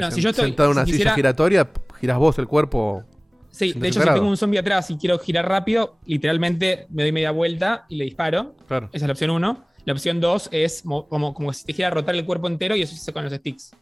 No, si yo estoy- sentado en una si silla giratoria, girás vos el cuerpo. Sí, de hecho, si tengo un zombie atrás y quiero girar rápido, literalmente me doy media vuelta y le disparo. Claro. Esa es la opción 1. La opción 2 es mo- como, como si te quiera rotar el cuerpo entero y eso se hace con los sticks.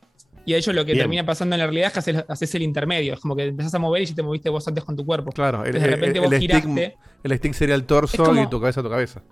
Y de hecho lo que Bien. termina pasando en la realidad es que haces, haces el intermedio. Es como que empezás a mover y ya te moviste vos antes con tu cuerpo. Claro, el, de repente el vos stick, giraste. el stick sería el torso como- y tu cabeza tu cabeza.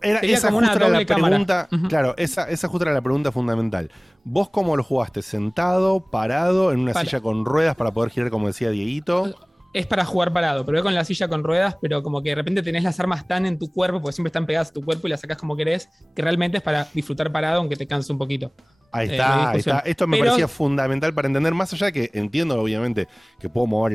Era, esa como una era la pregunta. Claro, esa, esa justo era la pregunta fundamental. ¿Vos cómo lo jugaste? ¿Sentado, parado, en una Para- silla con ruedas para poder girar como decía Dieguito? Es para jugar parado, pero con la silla con ruedas, pero como que de repente tenés las armas tan en tu cuerpo, porque siempre están pegadas a tu cuerpo y las sacás como querés, que realmente es para disfrutar parado, aunque te canse un poquito. Ahí Eh, está, ahí está. Esto me Pero- parecía fundamental para entender, más allá de que entiendo, obviamente, que puedo mover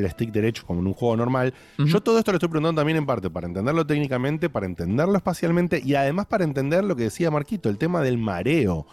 el stick derecho como en un juego normal. Yo todo esto lo estoy preguntando también en parte para entenderlo técnicamente, para entenderlo espacialmente y además para entender lo que decía Marquito, el tema del mareo.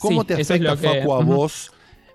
¿Cómo Sí, te es afecta, que- Facu, a vos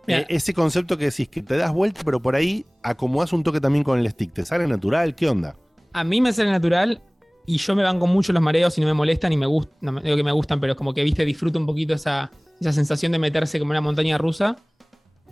Mira. eh, ese concepto que decís que te das vuelta, pero por ahí acomodás un toque también con el stick? ¿Te sale natural? ¿Qué onda? A mí me sale natural y yo me banco mucho los mareos y no me molestan y me gustan, no me- digo que me gustan, pero es como que, viste, disfruto un poquito esa, esa sensación de meterse como en una montaña rusa.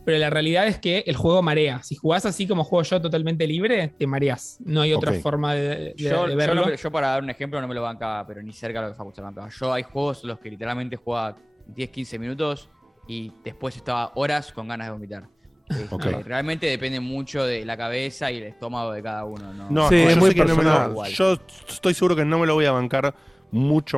Pero la realidad es que el juego marea. Si jugás así como juego yo totalmente libre, te mareás. No hay otra forma de, de- Yo, de verlo. yo para dar un ejemplo no me lo bancaba, pero ni cerca de lo que Facu se bancaba. Yo hay juegos en los que literalmente jugaba 10, 15 minutos y después estaba horas con ganas de vomitar. Este. Realmente depende mucho de la cabeza y el estómago de cada uno. No, No, Sí, yo es muy sé que no me lo- personal. Igual. yo estoy seguro que no me lo voy a bancar mucho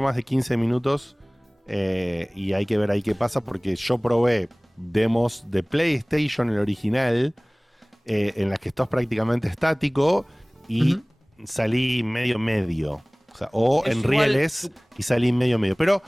más de 15 minutos. eh, y hay que ver ahí qué pasa, porque yo probé demos de PlayStation, el original, eh, en las que estás prácticamente estático y salí medio medio. O, sea, o Es en igual- reales y salí medio medio. Pero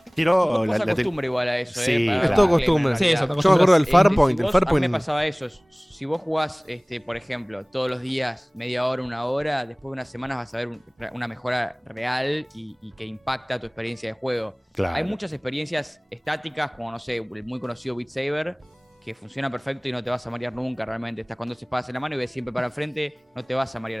quiero. Vos la- acostumbra igual a eso, Sí, ¿eh? Para- claro. Es todo costumbre. Sí, eso, Yo me acuerdo del Farpoint, si el Farpoint- A mí me pasaba eso. Si vos jugás, este, por ejemplo, todos los días, media hora, una hora, después de unas semanas vas a ver un- una mejora real y, y que impacta tu experiencia de juego. Claro. Hay muchas experiencias estáticas, como no sé, el muy conocido Beat Saber, que funciona perfecto y no te vas a marear nunca realmente. Estás cuando se pasa en la mano y ves siempre para enfrente, no te vas a marear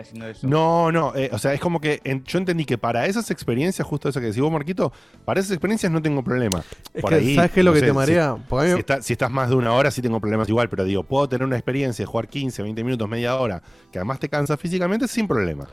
haciendo eso. No, no, eh, o sea, es como que en- yo entendí que para esas experiencias, justo eso que decís vos, Marquito, para esas experiencias no tengo problema. Es Por que, ahí, ¿sabes qué es lo no que sé, te marea? Si, Porque a mí- si está- si estás más de una hora, sí tengo problemas igual, pero digo, puedo tener una experiencia de jugar 15, 20 minutos, media hora, que además te cansa físicamente sin problema.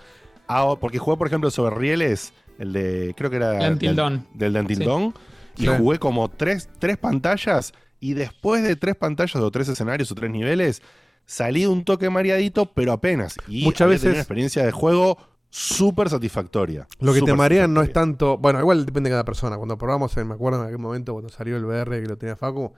Ah, porque jugué, por ejemplo, sobre rieles, el de, creo que era del, del de Until Sí. Dawn, y Sí. jugué como tres, tres pantallas, y después de tres pantallas o tres escenarios o tres niveles, salí un toque mareadito, pero apenas. Y Muchas veces- una experiencia de juego súper satisfactoria. Lo que te marea no es tanto. Bueno, igual depende de cada persona. Cuando probamos, me acuerdo en aquel momento cuando salió el VR que lo tenía Facu,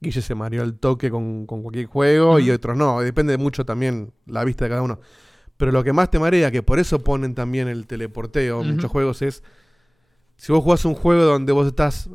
Guille se mareó el toque con, con cualquier juego y otros no. Depende mucho también la vista de cada uno. Pero lo que más te marea, que por eso ponen también el teleporteo en muchos juegos, es si vos jugás un juego donde vos estás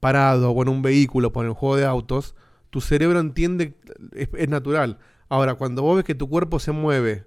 parado o en un vehículo, por el juego de autos, tu cerebro entiende, es, es natural. Ahora, cuando vos ves que tu cuerpo se mueve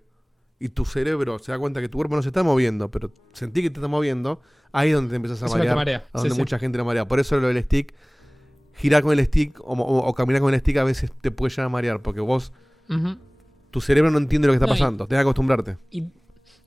y tu cerebro se da cuenta que tu cuerpo no se está moviendo, pero sentí que te está moviendo, ahí es donde te empiezas a Eso marear. marea, a donde sí, sí. mucha gente lo marea. Por eso lo del stick, girar con el stick o, o- o caminar con el stick a veces te puede llegar a marear, porque vos, tu cerebro no entiende lo que está No, y- pasando, tenés que acostumbrarte. Y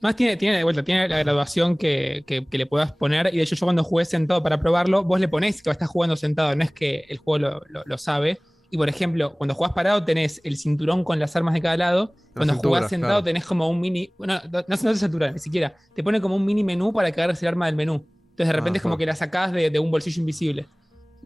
más tiene, tiene de vuelta, tiene la graduación que, que- que le puedas poner. Y de hecho, yo cuando jugué sentado para probarlo, vos le ponés que estás jugando sentado, no es que el juego lo, lo- lo sabe. Y por ejemplo, cuando jugás parado tenés el cinturón con las armas de cada lado. Cuando cintura, jugás sentado claro. tenés como un mini. Bueno, no, no, no es cintura, ni siquiera. Te pone como un mini menú para que agarres el arma del menú. Entonces de repente es como que la sacás de, de un bolsillo invisible.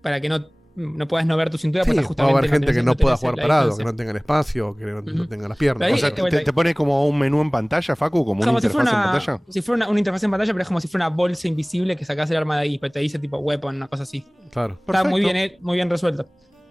Para que no, no puedas no ver tu cintura. Sí, porque puede justamente haber gente que no pueda jugar parado, que no tenga el espacio, que no, tenga las piernas. Ahí- O sea, te, te pone como un menú en pantalla, Facu, como una si interfaz en pantalla. si fuera una, una interfaz en pantalla, pero es como si fuera una bolsa invisible que sacás el arma de ahí, pero te dice tipo weapon, una cosa así. Claro. Está muy bien, muy bien resuelto.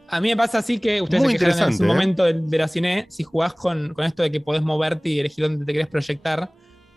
A mí me pasa así que ustedes Muy se quejaron en su ¿eh? momento de, de la cine, si jugás con, con esto de que podés moverte y elegir dónde te querés proyectar,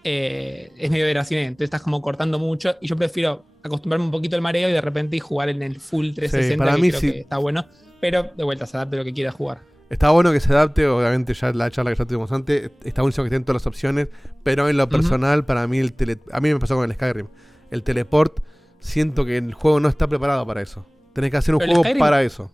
eh, es medio cine, entonces estás como cortando mucho y yo prefiero acostumbrarme un poquito al mareo y de repente jugar en el full 360 para que mí creo sí. que está bueno, pero de vuelta se adapte lo que quieras jugar. Está bueno que se adapte, obviamente ya la charla que ya tuvimos antes, está buenísimo que estén todas las opciones, pero en lo personal, para mí el tele, a mí me pasó con el Skyrim. El teleport, siento que el juego no está preparado para eso. Tenés que hacer un Pero juego Skyrim- para eso.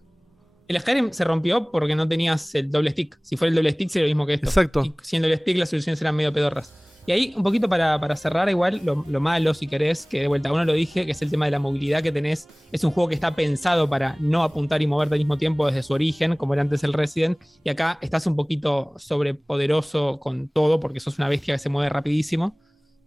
El Skyrim se rompió porque no tenías el doble stick. Si fuera el doble stick sería lo mismo que esto. Exacto. Y sin el doble stick las soluciones eran medio pedorras. Y ahí, un poquito para, para cerrar, igual, lo, lo malo, si querés, que de vuelta uno lo dije, que es el tema de la movilidad que tenés. Es un juego que está pensado para no apuntar y moverte al mismo tiempo desde su origen, como era antes el Resident. Y acá estás un poquito sobrepoderoso con todo, porque sos una bestia que se mueve rapidísimo.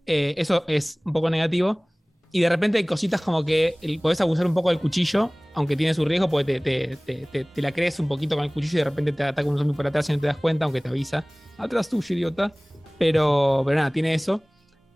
Eh, eso es un poco negativo. Y de repente hay cositas como que podés abusar un poco del cuchillo, aunque tiene su riesgo, porque te- te- te la crees un poquito con el cuchillo y de repente te ataca un zombie por atrás y no te das cuenta, aunque te avisa. Atrás tuyo, idiota. Pero, pero nada, tiene eso.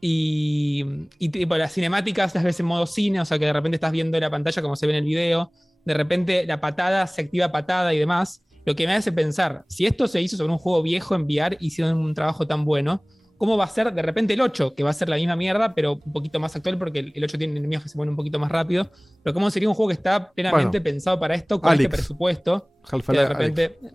Y, y tipo, las cinemáticas las ves en modo cine, o sea que de repente estás viendo la pantalla como se ve en el video. De repente la patada se activa patada y demás. Lo que me hace pensar, si esto se hizo sobre un juego viejo en VR, hicieron un trabajo tan bueno, ¿cómo va a ser de repente el 8? Que va a ser la misma mierda, pero un poquito más actual, porque el el 8 tiene enemigos que se mueven un poquito más rápido. Pero ¿cómo sería un juego que está plenamente Bueno. pensado para esto, con Alex. este presupuesto? Que de repente,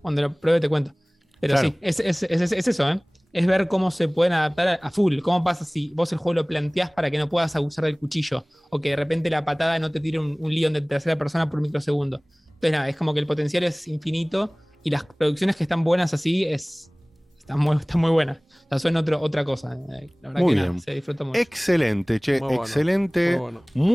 cuando lo pruebe te cuento. Pero Claro. sí, es, es- es- es eso, ¿eh? Es ver cómo se pueden adaptar a, full. ¿Cómo pasa si vos el juego lo planteás para que no puedas abusar del cuchillo? O que de repente la patada no te tire un, un león de tercera persona por microsegundo. Entonces, nada, es como que el potencial es infinito y las producciones que están buenas así es, están, muy, están muy buenas. O sea, son otro, otra cosa. eh, La verdad Muy que nada, bien. se disfruta mucho. Excelente, che, Muy bueno, excelente, muy muy,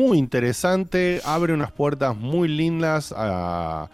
bueno. interesante, abre unas puertas muy lindas a-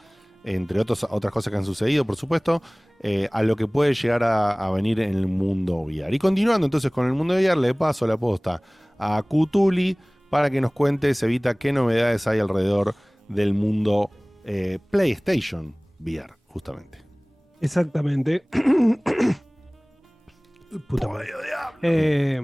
entre otros, otras cosas que han sucedido, por supuesto, eh, a lo que puede llegar a, a venir en el mundo VR. Y continuando entonces con el mundo VR, le paso la posta a Cutuli para que nos cuente, Evita, qué novedades hay alrededor del mundo eh, PlayStation VR, justamente. Exactamente. Puta madre. Eh,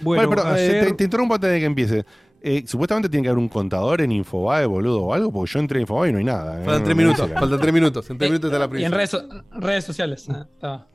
Bueno, bueno, pero eh, ayer- te, te interrumpo antes de que empiece. Eh, supuestamente tiene que haber un contador en Infobae, boludo, o algo, porque yo entré en Infobae y no hay nada. eh, Faltan tres minutos, faltan tres minutos. En tres minutos está la Y en primicia. redes, so- redes sociales. ah, estaba.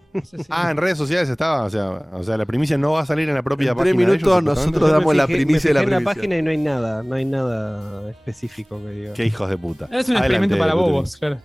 Ah, en redes sociales estaba, o sea, o sea, la primicia no va a salir en la propia En tres página. de ellos, minutos nosotros damos la primicia de la fijé en la primicia. página y no hay nada, no hay nada específico que diga. Qué hijos de puta. Es un experimento para bobos, claro.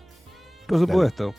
Por supuesto.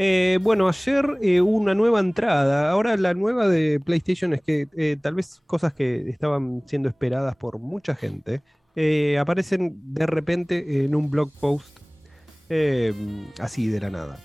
Eh, bueno, ayer eh, hubo una nueva entrada. Ahora la nueva de PlayStation es que eh, tal vez cosas que estaban siendo esperadas por mucha gente aparecen de repente en un blog post eh, así de la nada.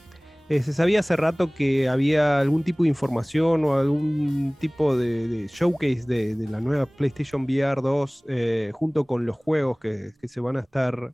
Se sabía hace rato que había algún tipo de información o algún tipo de, showcase de, la nueva PlayStation VR 2 eh, junto con los juegos que, se van a estar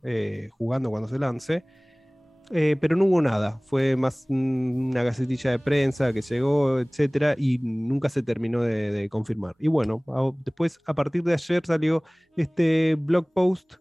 jugando cuando se lance. Eh, pero no hubo nada, fue más una gacetilla de prensa que llegó, etcétera, y nunca se terminó de, confirmar. Y bueno, después, a partir de ayer salió este blog post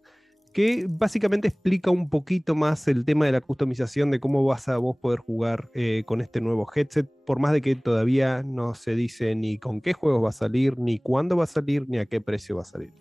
que básicamente explica un poquito más el tema de la customización, de cómo vas a vos poder jugar eh, con este nuevo headset, por más de que todavía no se dice ni con qué juegos va a salir, ni cuándo va a salir, ni a qué precio va a salir.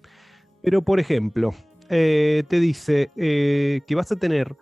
Pero, por ejemplo, eh, te dice que vas a tener,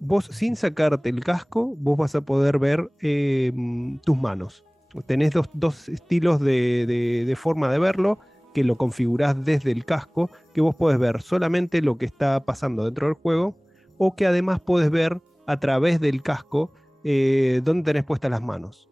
vos sin sacarte el casco, vos vas a poder ver mm, tus manos. Tenés dos, dos estilos de, de- de forma de verlo, que lo configurás desde el casco, que vos podés ver solamente lo que está pasando dentro del juego, o que además podés ver a través del casco eh, dónde tenés puestas las manos.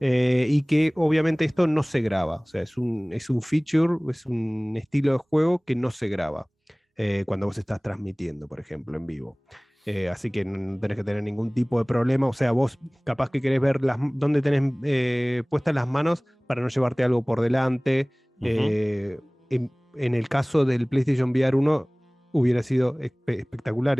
Eh, y que obviamente esto no se graba, o sea, es un, es un feature, es un estilo de juego que no se graba eh, cuando vos estás transmitiendo, por ejemplo, en vivo. Eh, así que no tenés que tener ningún tipo de problema. O sea, vos capaz que querés ver las, dónde tenés eh, puestas las manos para no llevarte algo por delante. Eh, en, en el caso del PlayStation VR 1 hubiera sido espe- espectacular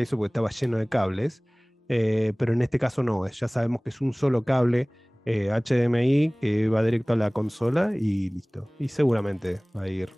eso porque estaba lleno de cables. pero en este caso no, ya sabemos que es un solo cable HDMI que va directo a la consola y listo. Y seguramente va a ir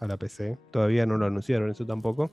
a la PC. Todavía no lo anunciaron eso tampoco.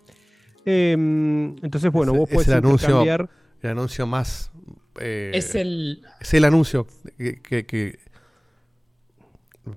Em, entonces, bueno, vos es podés el anuncio, intercambiar. el anuncio más. eh, Es el- Es el anuncio que. que- que-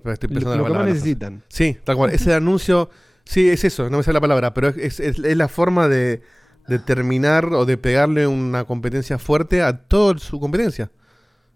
Estoy Lo- pensando en la lo que más necesitan. Sí, tal cual. Es el anuncio. Sí, es eso, no me sale la palabra, pero es, es- es- es la forma de, de terminar o de pegarle una competencia fuerte a toda su competencia.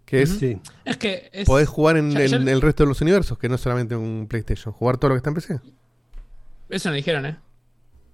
Que es. Sí. Es que es- Podés jugar en, ya- ya- en el resto de los universos, que no es solamente un PlayStation. Jugar todo lo que está en PC. Eso no dijeron, ¿eh?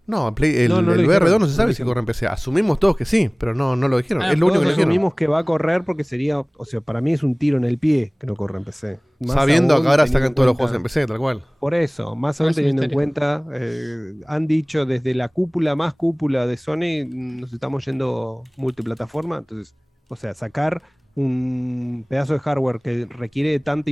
No, Play- el, No, no lo el dijeron, VR2 no no se sabe si corre en PC. Asumimos todos que sí, pero no, no lo dijeron. Ah, es lo único que asumimos que va a correr porque sería, o sea, para mí es un tiro en el pie que no corre en PC. Más Sabiendo aún que ahora sacan en todos los juegos en PC, tal cual. Por eso, más No aún es teniendo en cuenta, eh, han dicho desde la cúpula más cúpula de Sony, nos estamos yendo multiplataforma, entonces, o sea, sacar un pedazo de hardware que requiere de tanta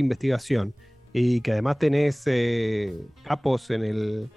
investigación y que además tenés eh, capos en el,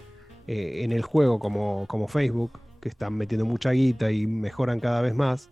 eh, en el juego como, como Facebook, que están metiendo mucha guita y mejoran cada vez más,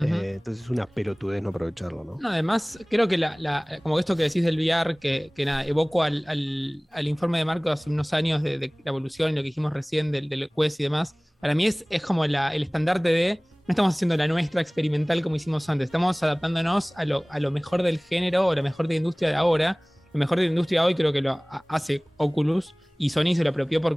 eh, entonces es una pelotudez no aprovecharlo, ¿no? No, además, creo que la, la- como esto que decís del VR, que, que nada, evoco al, al- al informe de Marco hace unos años de, de la evolución y lo que dijimos recién del, del Quest y demás, para mí es, es como la- el estandarte de, no estamos haciendo la nuestra experimental como hicimos antes, estamos adaptándonos a lo, a lo mejor del género o lo mejor de la industria de ahora. Lo mejor de la industria hoy creo que lo ha- hace Oculus y Sony se lo apropió por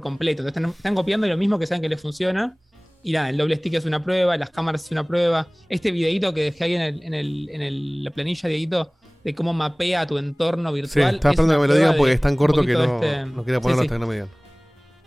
completo. Entonces están, están copiando lo mismo que saben que les funciona Y nada, el doble stick es una prueba, las cámaras es una prueba. Este videito que dejé ahí en, el, en, el, en el- la planilla, Dieguito, de cómo mapea tu entorno Sí, virtual. estaba es esperando una que me lo prueba digan porque es tan corto que no, este- no quería Sí, ponerlo sí. hasta que no me digan.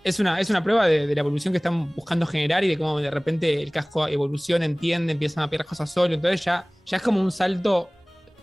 Es una, es una prueba de, de la evolución que están buscando generar y de cómo de repente el casco evoluciona, entiende, empieza a mapear cosas solo. Entonces ya, ya es como un salto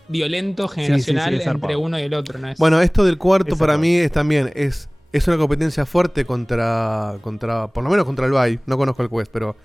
violento, sí, sí, generacional entre uno y el otro. ¿no? Es- Bueno, esto del cuarto para mí es también es, es una competencia fuerte contra, contra, por lo menos contra el Vive. No conozco el Quest, pero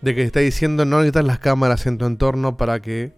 de que está diciendo no necesitas las cámaras en tu entorno para que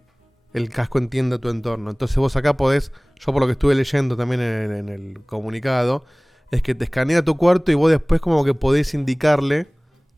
el casco entienda tu entorno. Entonces vos acá podés, yo por lo que estuve leyendo también en, en el comunicado, es que te escanea tu cuarto y vos después como que podés indicarle,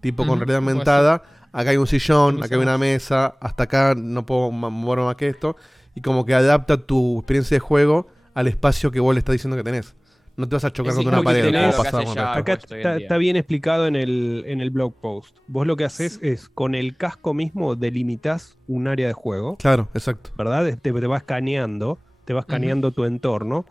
tipo con realidad aumentada, acá hay un sillón, acá hay una mesa, hasta acá no puedo ma- mover más que esto, y como que adapta tu experiencia de juego al espacio que vos le estás diciendo que tenés. No te vas a chocar Es contra una pared. tenés- como pasaba con el- Acá está, está bien explicado en el, en el blog post. Vos lo que haces es con el casco mismo delimitas un área de juego. Claro, exacto. ¿Verdad? Te, te va escaneando, te va escaneando tu entorno.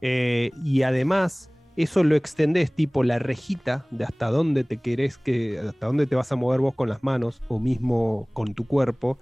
eh, y además, eso lo extendés tipo la rejita de hasta dónde te querés que. hasta dónde te vas a mover vos con las manos, o mismo con tu cuerpo,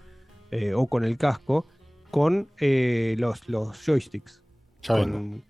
eh, o con el casco, con eh, los, los joysticks. Ya Con-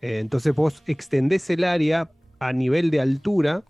eh, entonces vos extendés el área a nivel de altura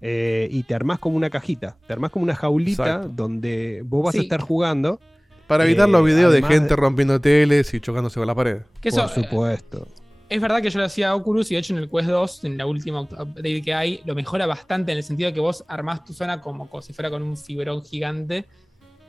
eh, y te armás como una cajita, te armás como una jaulita Exacto. donde vos vas a estar jugando. Para evitar eh, los videos de gente rompiendo teles y chocándose con la pared. Que eso, Por supuesto. Es verdad que yo lo hacía a Oculus y de hecho en el Quest 2, en la última update que hay, lo mejora bastante en el sentido de que vos armás tu zona como, como si fuera con un fibrón gigante.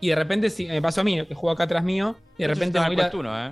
Y de repente, si, me pasó a mí, que juego acá atrás mío, y de repente estaba me en voy a- Quest 1, ¿eh?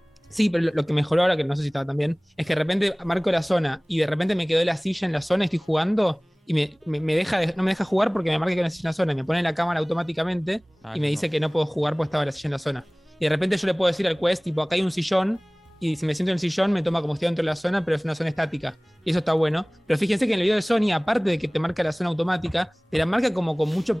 Sí, pero lo, que mejoró ahora, que no sé si estaba tan bien, es que de repente marco la zona y de repente me quedó la silla en la zona estoy jugando y me, me- me deja de- no me deja jugar porque me marca que una silla en la zona y me pone la cámara automáticamente Ah, y me dice que no puedo jugar porque estaba la silla en la zona. Y de repente yo le puedo decir al quest, tipo, acá hay un sillón y si me siento en el sillón me toma como estoy dentro de la zona, pero es una zona estática. Y eso está bueno. Pero fíjense que en el video de Sony, aparte de que te marca la zona automática, te la marca como con mucho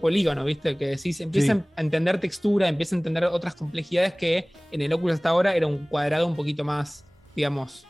polígono, ¿viste? Que decís, empieza Sí. a entender textura, empieza a entender otras complejidades que en el Oculus hasta ahora era un cuadrado un poquito más, digamos,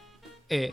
eh,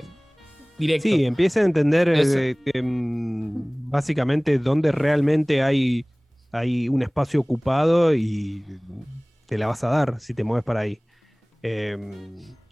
directo. Sí, empieza a entender eh, mm, básicamente dónde realmente hay, hay un espacio ocupado y te la vas a dar si te mueves para ahí. Eh,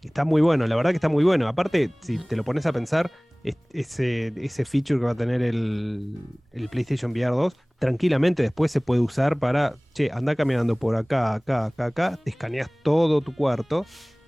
está muy bueno, la verdad que está muy bueno. Aparte, si te lo pones a pensar, es- ese, ese feature que va a tener el, el PlayStation VR 2, tranquilamente después se puede usar para, che, anda caminando por acá, acá, acá, acá, te escaneas todo tu cuarto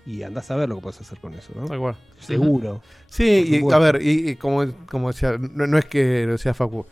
y andás a ver lo que puedes hacer con eso, ¿no? Tal cual. Seguro. Sí, y a ver, y, y como, como decía, no, no es que lo decía Facu,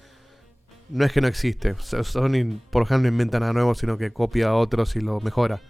no es que no existe. So- Sony, por ejemplo, no inventa nada nuevo, sino que copia a otros y lo mejora.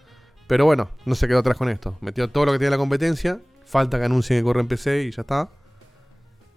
Pero bueno, no se quedó atrás con esto. Metió todo lo que tiene la competencia, falta que anuncien que corre en PC y ya está.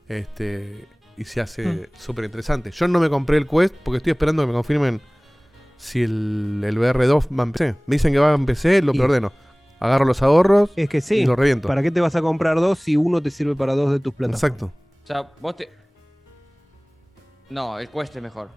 Este, y se hace súper interesante. Yo no me compré el Quest porque estoy esperando que me confirmen si el, el VR2 va en PC. Me dicen que va en PC, lo Y- preordeno. Agarro los ahorros Es que sí. y lo reviento. ¿Para qué te vas a comprar dos si uno te sirve para dos de tus plataformas? Exacto. O sea, vos te. No, el Quest es mejor.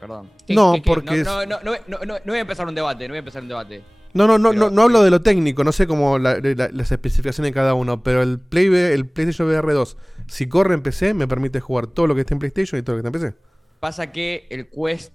Perdón. No, porque es- No, no, no, no, no, no voy a empezar un debate, no voy a empezar un debate. No, no, no, Pero- no, no hablo de lo técnico, no sé cómo la- la- las especificaciones de cada uno, pero el, Play, el PlayStation VR 2, si corre en PC, me permite jugar todo lo que esté en PlayStation y todo lo que esté en PC. Pasa que el Quest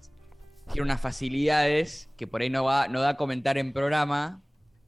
tiene unas facilidades que por ahí no va, no da a comentar en programa,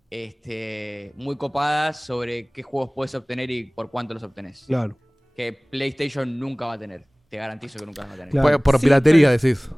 este, muy copadas sobre qué juegos puedes obtener y por cuánto los obtenés. Claro. Que PlayStation nunca va a tener. Te garantizo que nunca los va a tener. Por, por Sí, piratería pero- decís.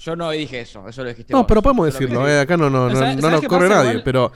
Yo no dije eso, eso lo dijiste No, vos. pero podemos decirlo, eh, acá no, no, no, ¿Sabes- no sabes nos corre pasa nadie, pero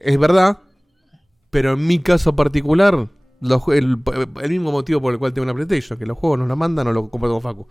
es verdad, pero en mi caso particular, los el, el mismo motivo por el cual tengo una PlayStation, que los juegos nos lo mandan o lo compro con Facu.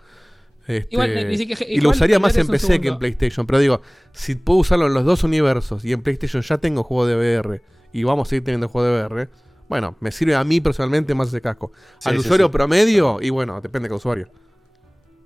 Este, Igual, ni siquiera- y lo usaría más en PC que en. PlayStation, pero digo, si puedo usarlo en los dos universos y en PlayStation ya tengo juego de VR y vamos a seguir teniendo juego de VR, bueno, me sirve a mí personalmente más ese casco. Sí, Al sí, usuario sí. promedio, y bueno, depende de cada usuario.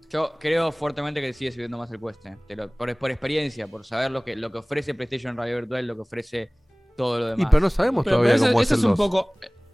Yo creo fuertemente que sigue subiendo más el Quest. eh. Te lo- por, por experiencia, por saber lo que, lo que ofrece PlayStation Radio Virtual, lo que ofrece todo lo demás. Y pero no sabemos Pero, todavía pero eso, cómo eso es el un 2. poco.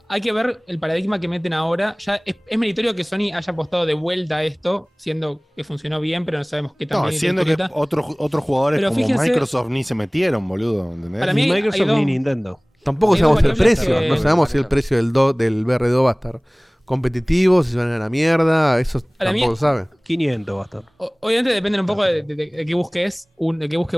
Hay que ver el paradigma que meten ahora. Ya es, es meritorio que Sony haya apostado de vuelta a esto, siendo que funcionó bien, pero no sabemos qué tan No, siendo que otros, otros jugadores Pero como fíjense- Microsoft ni se metieron, boludo. ¿entendés? Para mí Ni Microsoft ni Nintendo. Tampoco sabemos el precio, que- no sabemos si el precio del, do, del VR2 va a estar competitivos, si se van a la mierda, eso tampoco se sabe. 500 va a estar. O- Obviamente depende un poco de, de- de qué busques, un- de qué busque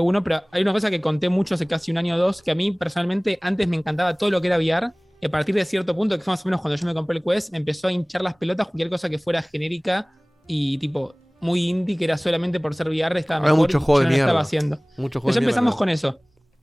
uno, pero hay una cosa que conté mucho hace casi un año o dos, que a mí personalmente antes me encantaba todo lo que era VR, y a partir de cierto punto, que fue más o menos cuando yo me compré el Quest, me empezó a hinchar las pelotas cualquier cosa que fuera genérica y tipo muy indie, que era solamente por ser VR, estaba Hay mejor mucho y juego yo de no estaba haciendo. Mucho juego Pues de mierda, empezamos con eso.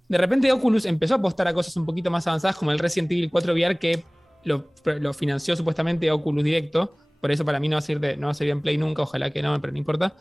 De repente Oculus empezó a apostar a cosas un poquito más avanzadas como el Resident Evil 4 VR que lo, financió supuestamente Oculus directo. Por eso para mí no va a ser de, no va a salir en Play nunca, ojalá que no, pero no importa.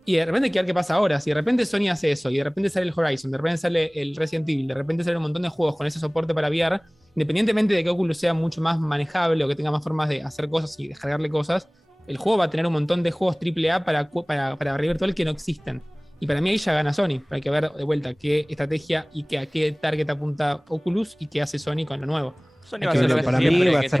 Y de repente qué pasa ahora. Si de repente Sony hace eso, y de repente sale el Horizon, de repente sale el Resident Evil, de repente sale un montón de juegos con ese soporte para VR, independientemente de que Oculus sea mucho más manejable o que tenga más formas de hacer cosas y descargarle cosas, el juego va a tener un montón de juegos AAA para, para, para virtual que no existen. Y para mí ahí ya gana Sony. Hay que ver de vuelta qué estrategia y qué, a qué target apunta Oculus y qué hace Sony con lo nuevo. Sony va a hacer para mí siempre, va a que ser-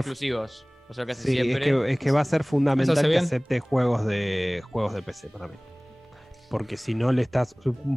exclusivos. O sea, que hace Sí, es siempre. que, es que va a ser fundamental ¿Eso hace que acepte juegos de juegos de PC para mí. Porque si no le estás,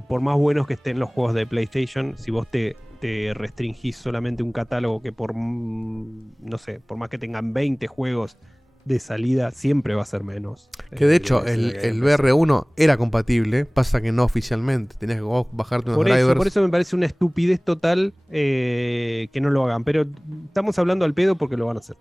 por más buenos que estén los juegos de PlayStation, si vos te, te restringís solamente un catálogo que por, mm, no sé, por más que tengan 20 juegos de salida, siempre va a ser menos. Que de Eh, hecho, el, el VR1 era compatible, pasa que no oficialmente. Tenías que vos bajarte unos Por eso, drivers. por eso me parece una estupidez total eh, que no lo hagan. Pero estamos hablando al pedo porque lo van a hacer.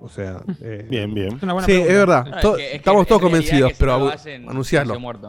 O sea, eh, Bien, bien. Sí, es verdad. No, es To- que- es que estamos todos convencidos, si pero anunciarlo. nació muerto.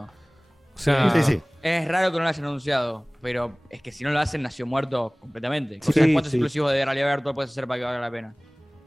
O sea, Sí, sí. Es raro que no lo hayan anunciado, pero es que si no lo hacen, nació muerto completamente. Sí, O sea, ¿Cuántos sí. exclusivos de realidad virtual puedes hacer para que valga la pena?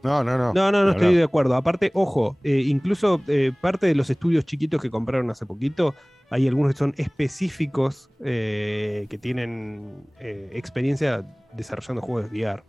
No, no, no. No, no, no estoy de acuerdo. Aparte, ojo, eh, incluso eh, parte de los estudios chiquitos que compraron hace poquito, hay algunos que son específicos eh, que tienen experiencia desarrollando juegos de VR.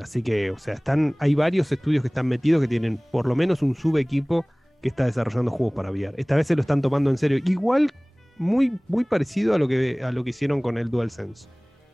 Así que, o sea, están, hay varios estudios que están metidos que tienen por lo menos un subequipo que está desarrollando juegos para VR. Esta vez se lo están tomando en serio. Igual, muy, muy parecido a lo que, a lo que hicieron con el DualSense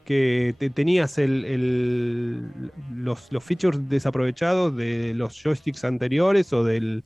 que te- tenías el, el- los, los features desaprovechados de los joysticks anteriores o del,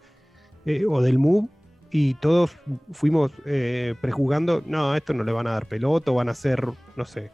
eh, o del Move y todos fuimos eh, prejuzgando, no, esto no le van a dar pelota, o van a ser, no sé,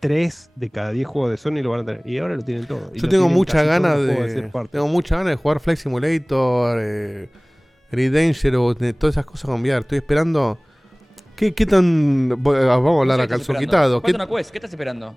tres de cada diez juegos de Sony lo van a tener. Y ahora lo tienen todo. Yo tengo los juegos de. party. Tengo muchas ganas de jugar Flight Simulator, eh, Grid Dangerous, de todas esas cosas con VR. Estoy esperando. ¿Qué, qué tan. eh, Vamos a hablar ¿Qué a calzón quitado. ¿Qué- ¿Cuánto una Quest? ¿Qué estás esperando?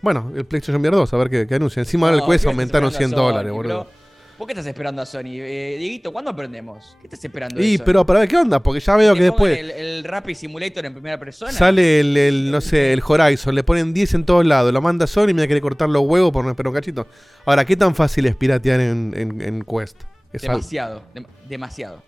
Bueno, el PlayStation VR 2, a ver qué, qué anuncia. Encima ahora No, el Quest ¿qué estás aumentaron esperando 100 a Sony, dólares, boludo. ¿Por qué estás esperando a Sony? Eh, Dieguito, ¿cuándo aprendemos? ¿Qué estás esperando de Y, Sony? pero para ver qué onda, porque ya veo que ¿Que pongan después. El, el Rapid Simulator en primera persona. Sale el, el, no sé, el Horizon, le ponen 10 en todos lados, lo manda Sony y me quiere cortar los huevos por no esperar un cachito. Ahora, ¿qué tan fácil es piratear en, en, en Quest? Es Demasiado, dem- demasiado.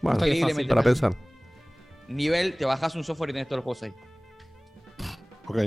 Bueno, Increíblemente para pensar. Nivel, te bajas un software y tenés todos los juegos ahí.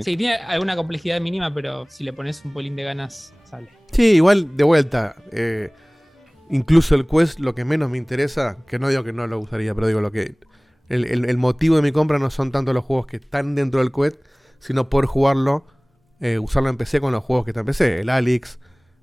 Sí, tiene alguna complejidad mínima, pero si le pones un polín de ganas, sale. Sí, igual, de vuelta. eh, incluso el Quest, lo que menos me interesa, que no digo que no lo usaría, pero digo lo que. El, el- el motivo de mi compra no son tanto los juegos que están dentro del Quest, sino poder jugarlo, eh, usarlo en PC con los juegos que están en PC. El Alex,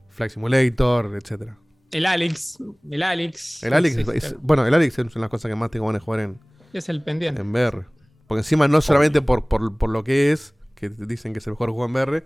Flight Simulator, etcétera. El Alex, el Alex. El Alex, es- bueno, el Alex es una de las cosas que más tengo ganas de jugar en, es el pendiente. en VR. Porque encima no solamente por, por, por lo que es, que te dicen que es el mejor juego en VR,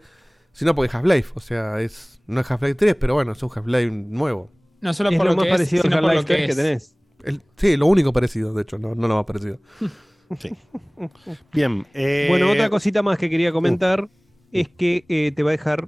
sino porque es Half-Life. O sea, es no es Half-Life 3, pero bueno, es un Half-Life nuevo. No solo Es por lo lo, más que parecido es, sino por lo Half-Life que 3 que es. tenés. El- sí, lo único parecido, de hecho, no, no lo más parecido. Sí. Bien. eh, Bueno, otra cosita más que quería comentar es que eh, te va a dejar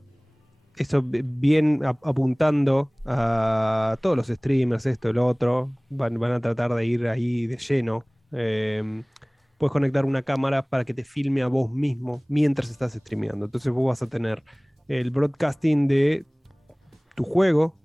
eso bien ap- apuntando a todos los streamers, esto, lo otro. Van, van a tratar de ir ahí de lleno. Eh, puedes conectar una cámara para que te filme a vos mismo mientras estás streameando. Entonces vos vas a tener el broadcasting de tu juego.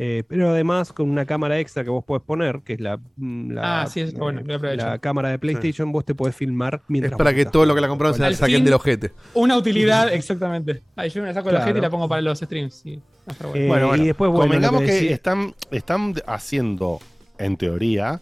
eh, pero además con una cámara extra que vos podés poner, que es la, mm, la, Ah, sí, bueno, aprovecho. la cámara de PlayStation, vos te podés filmar mientras Es para que todo lo que la compraron se la saquen del ojete. Una utilidad, exactamente. Ahí yo me la saco la Claro. gente y la pongo para los streams. sí. Va a estar bueno. Eh, Bueno, bueno. y después, bueno, convengamos que, que están, están haciendo, en teoría,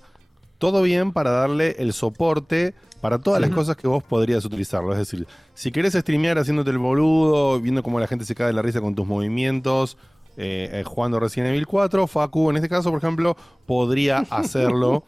todo bien para darle el soporte para todas las cosas que vos podrías utilizarlo. Es decir, si querés streamear haciéndote el boludo, viendo cómo la gente se cae de la risa con tus movimientos, eh, eh, jugando Resident Evil 4, Facu, en este caso, por ejemplo, podría hacerlo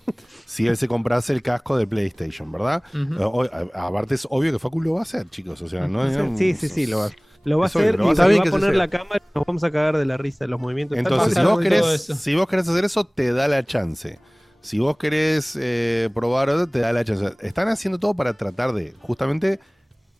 si él se comprase el casco de PlayStation, ¿verdad? Eh, o- aparte es obvio que Facu lo va a hacer, chicos. O sea, no Sí, sí, sí, sí, lo va, va a hacer lo va a y hacer va bien a poner sea. la cámara nos vamos a cagar de la risa de los movimientos. Entonces, si vos, querés, si vos querés hacer eso, te da la chance. Si vos querés eh, probar te da la chance. Están haciendo todo para tratar de, justamente,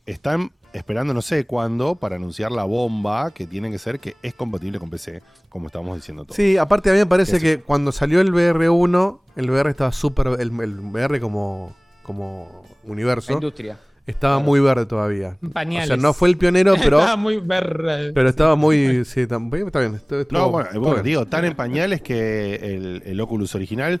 están esperando no sé cuándo para anunciar la bomba que tiene que ser que es compatible con PC, como estábamos diciendo todos. Sí, aparte a mí me parece Que que cuando salió el VR1, el VR estaba súper. El, el VR como, como universo. La industria. Estaba muy verde todavía. Pañales. O sea, no fue el pionero, pero. Estaba muy verde. Pero estaba muy. Sí, tam- está bien. No, bueno, está bueno, bien. digo, tan en pañales que el, el Oculus original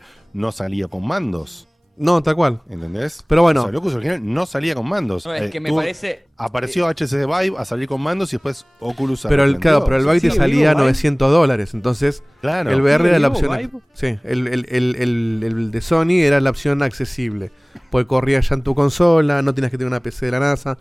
no salía con mandos. No, tal cual. ¿Entendés? Pero bueno. O sea, el Oculus original no salía con mandos. No, es Eh, que me parece- Apareció HTC Vive a salir con mandos y después Oculus Pero el, claro, pero el O sea, Vive te salía vivo, Vive. 900 dólares. Entonces, Claro. el VR ¿Sigue era la vivo, opción. Vive? Sí, el, el- el- el- el de Sony era la opción accesible. Porque corría ya en tu consola, no tenías que tener una PC de la NASA.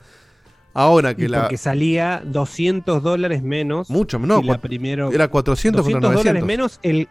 Ahora que Y la. Porque salía 200 dólares menos. Mucho, no, que la cua- primero, era 400 contra 200 dólares 900. menos el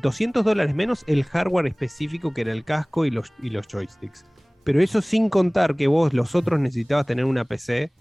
200 dólares menos el hardware específico que era el casco y los, y los joysticks. Pero eso sin contar que vos los otros necesitabas tener una PC.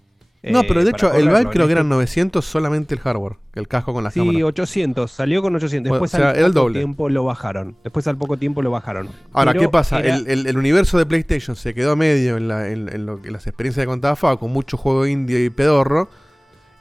No, eh, pero de hecho, el. Vive creo que eran este- 900 solamente el hardware, el casco con las Sí, cámaras. 800, salió con 800. Bueno, Después o sea, al el poco doble. tiempo lo bajaron. Después al poco tiempo lo bajaron. Ahora, Pero ¿qué pasa? era- El, el- el universo de PlayStation se quedó a medio en, la- en- en lo que las experiencias que contaba Fab, con mucho juego indie y pedorro.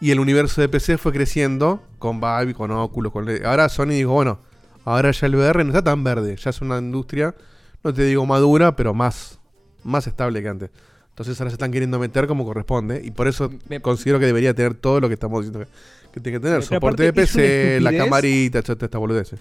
Y el universo de PC fue creciendo con Vive, con Oculus. Con... Ahora Sony dijo, bueno, ahora ya el VR no está tan verde. Ya es una industria, no te digo madura, pero más, más estable que antes. Entonces ahora se están queriendo meter como corresponde. Y por eso considero que debería tener todo lo que estamos diciendo que, tiene que tener. Soporte de PC, la camarita, etcétera, esta boludez.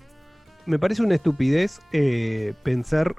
me parece una estupidez eh, pensar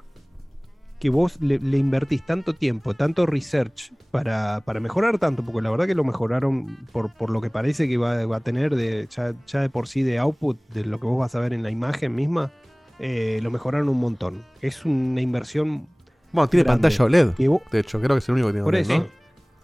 que vos le, le invertís tanto tiempo, tanto research para, para mejorar tanto, porque la verdad que lo mejoraron por, por lo que parece que va, va a tener de, ya, ya de por sí de output, de lo que vos vas a ver en la imagen misma, eh, lo mejoraron un montón. Es una inversión. Bueno, tiene grande. pantalla OLED. Que vos- De hecho, creo que es el único que tiene por OLED, eso. ¿no?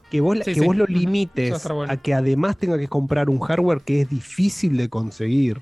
Que vos, la- Sí, que sí. vos lo limites bueno. a que además tenga que comprar un hardware que es difícil de conseguir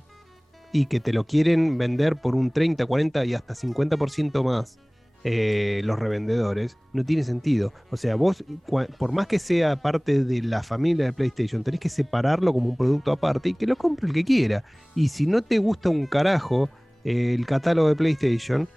y que te lo quieren vender por un 30, 40 y hasta 50% más eh, los revendedores, no tiene sentido. O sea, vos, por más que sea parte de la familia de PlayStation, tenés que separarlo como un producto aparte y que lo compre el que quiera. Y si no te gusta un carajo eh, el catálogo de PlayStation,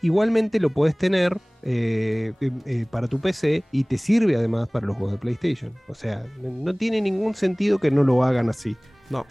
igualmente lo podés tener eh, eh, eh, para tu PC y te sirve además para los juegos de PlayStation. O sea, no- tiene ningún sentido que no lo hagan así. No.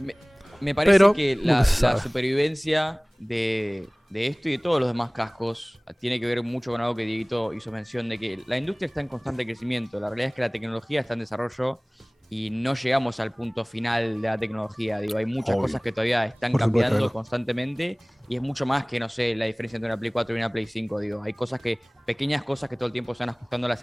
Me, me parece Pero, que la, supervivencia de, de esto y de todos los demás cascos tiene que ver mucho con algo que Dieguito hizo mención de que la industria está en constante crecimiento. La realidad es que la tecnología está en desarrollo y no llegamos al punto final de la tecnología. Digo, hay muchas Obvio. cosas que todavía están Por cambiando constantemente y es mucho más que, no sé, la diferencia entre una Play 4 y una Play 5. Digo, hay cosas que, pequeñas cosas que todo el tiempo están ajustando a las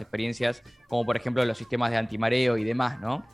experiencias, como por ejemplo los sistemas de antimareo y demás, ¿no?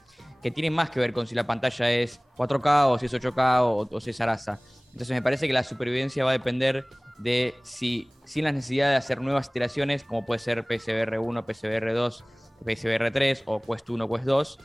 que tienen más que ver con si la pantalla es 4K o si es 8K o, o si es Arasa. Entonces me parece que la supervivencia va a depender de si, sin la necesidad de hacer nuevas iteraciones, como puede ser PSVR 1, PSVR 2, PSVR 3 o Quest 1, Quest 2,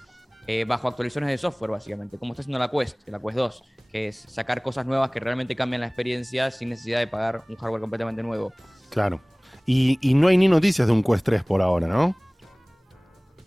eh, bajo actualizaciones de software básicamente, como está haciendo la Quest, la Quest 2, que es sacar cosas nuevas que realmente cambian la experiencia sin necesidad de pagar un hardware completamente nuevo. Claro. Y, y no hay ni noticias de un Quest 3 por ahora, ¿no?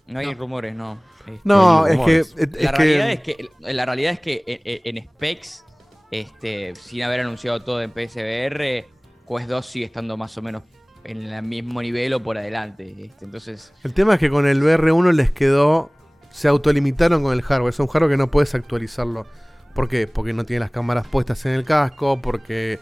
No hay rumores, no. Este, No, es rumores. que. es la, realidad es que la realidad es que en, en specs, este, sin haber anunciado todo en PSVR, Quest 2 sigue estando más o menos en el mismo nivel o por adelante. este, entonces, El tema es que con el VR1 les quedó. Se autolimitaron con el hardware. Es un hardware que no puedes actualizarlo. ¿Por qué? Porque no tiene las cámaras puestas en el casco. Porque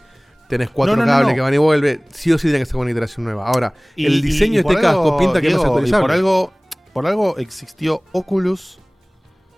tenés cuatro No, no, no, cables no. que van y vuelven. Sí o sí tiene que ser una iteración nueva. Ahora, Y- el diseño y de este algo, casco pinta que no y actualizable. por algo, por algo existió Oculus,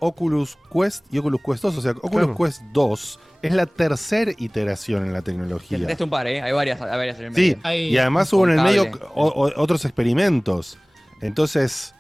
Oculus Quest y Oculus Quest 2. O sea, Oculus Claro. Quest 2 es la tercera iteración en la tecnología. testaste un par, ¿eh? Hay varias, hay varias en el Sí, medio. y además hubo en el medio cable. o- o- otros experimentos. Entonces,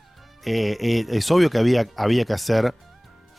eh, eh, es obvio que había, había que hacer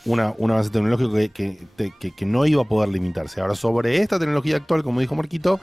una, un avance tecnológico que, que- te- que- que no iba a poder limitarse. Ahora, sobre esta tecnología actual, como dijo Marquito,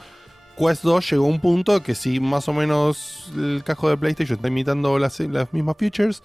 Quest 2 llegó a un punto que si más o menos el casco de PlayStation está imitando las, las mismas features,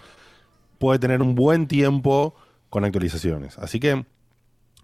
puede tener un buen tiempo con actualizaciones. Así que,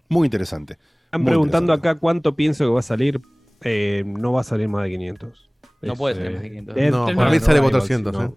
muy interesante. Están Muy preguntando acá cuánto pienso que va a salir. Eh, no va a salir más de 500. No Es, puede salir eh, más de 500. Dead- No, para mí no sale Arrival, 400, si no- eh.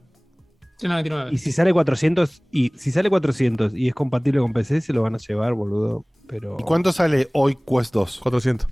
399. Y si sale 400 y si sale 400 y es compatible con PC, se lo van a llevar, boludo. Pero ¿Y cuánto sale hoy Quest 2? 400.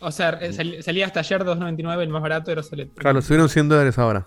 O sea, eh, sal- salía hasta ayer 299, el más barato, ahora sale. Claro, subieron 100 dólares ahora.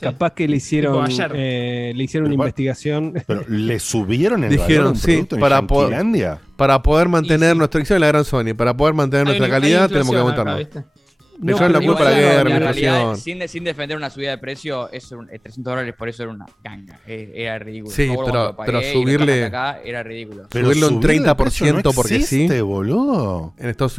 Capaz que le hicieron eh, le hicieron una investigación. Pero le subieron el Dijeron, sí, para, po- Yanquilandia? para poder mantener nuestra hicieron la gran Sony, para poder mantener Hay nuestra calidad tenemos que inflación acá, aumentarnos. ¿viste? Le echaron la Igual, culpa a la en guerra, la realidad, inflación. sin, de- sin defender una subida de precio, era un- eh, 300 dólares por eso era una ganga. eh, Era ridículo. Sí, pero- pagué subirle- acá era ridículo. Pero Subirlo un subir de 30% precio no porque sí. boludo. En Estados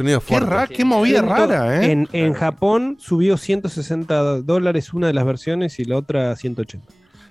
Unidos Qué, fuerte. ra- qué movida rara, ¿eh? En, en Japón subió 160 dólares una de las versiones y la otra 180.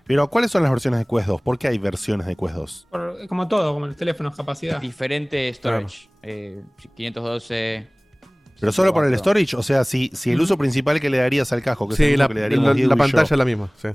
Pero ¿cuáles son las versiones de Quest 2? ¿Por qué hay versiones de Quest 2? Por- como todo, como los teléfonos, capacidad. Diferente storage. eh, 512. Pero solo por el 64. storage, o sea, si, si el uso principal que le darías al casco, que es el Sí, mismo la, que le daríamos la- la pantalla yo, es la misma. Sí.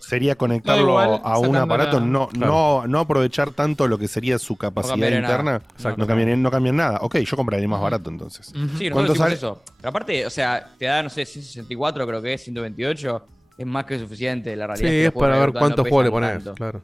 sería conectarlo igual, a un aparato, la- no, Claro. no, no aprovechar tanto lo que sería su capacidad interna. Exacto. No, cambiaría, no cambian nada. Ok, yo compraría más barato entonces. Sí, nosotros ¿Cuánto decimos sale? eso. Pero aparte, o sea, te da, no sé, 164 creo que es, 128. Es más que suficiente, la realidad. Sí, es para ver cuántos juegos le pones. Claro.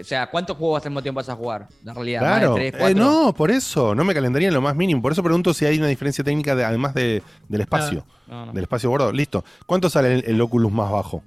O sea, ¿cuántos juegos al mismo tiempo vas a jugar? La realidad, Claro. más de 3, Eh, 4. no, por eso. No me calentaría en lo más mínimo. Por eso pregunto si hay una diferencia técnica de- además de, del espacio. No, no. Del espacio gordo. Listo. ¿Cuánto sale el, el Oculus más bajo?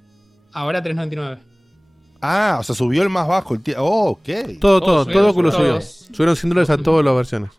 Ahora 399. Ah, o sea, subió el más bajo. El oh, ok. Todo, Todos todo, subieron, todo Oculus subió. Subieron 100 dólares a todas las versiones.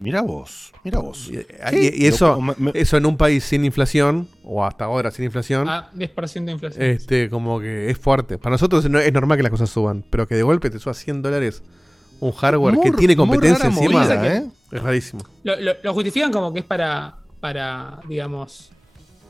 Mira vos, mira vos. Y, y eso, Loco, me- me- eso en un país sin inflación, o hasta ahora sin inflación, Ah, 10% de inflación. este como que es fuerte. Para nosotros no- es normal que las cosas suban, pero que de golpe te suba 100 dólares un hardware Muy- que tiene competencia encima, movida, ¿eh? es rarísimo. Lo, lo- lo justifican como que es para, para, digamos,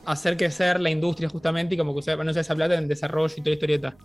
hacer crecer la industria justamente y como que usa- no usa esa plata en desarrollo y toda la historieta.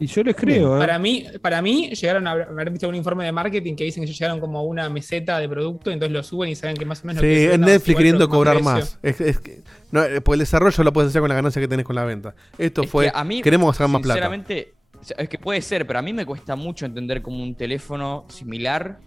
Y yo les creo, ¿eh? Para mí, para mí, llegaron a haber- visto un informe de marketing que dicen que ellos llegaron como a una meseta de producto, entonces lo suben y saben que más o menos lo que Sí, se es venda Netflix queriendo cobrar más. Es, es que, no, eh, porque el desarrollo lo puedes hacer con la ganancia que tenés con la venta. Esto Es fue, que a mí, queremos sacar más plata. Sinceramente, es que puede ser, pero a mí me cuesta mucho entender cómo un teléfono similar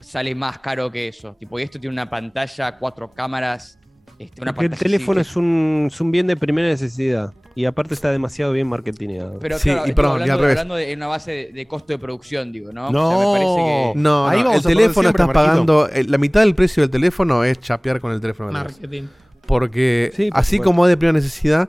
sale más caro que eso. Tipo, y esto tiene una pantalla, cuatro cámaras, este, una el teléfono es un, es un bien de primera necesidad. Y aparte está demasiado bien marketingado. Pero Sí, claro, y perdón, y hablando, al revés. hablando de una base de, de costo de producción, digo, ¿no? No. O sea, me parece que... No, Ahí no, vamos el teléfono siempre, estás pagando. el- la mitad del precio del teléfono es chapear con el teléfono. Marketing. Porque Sí, por así supuesto. como es de primera necesidad,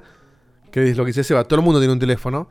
que es lo que dice Seba, todo el mundo tiene un teléfono.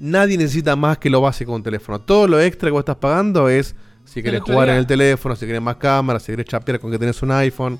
Nadie necesita más que lo básico de un teléfono. Todo lo extra que vos estás pagando es si querés jugar día- en el teléfono, si querés más cámaras, si querés chapear con que tenés un iPhone,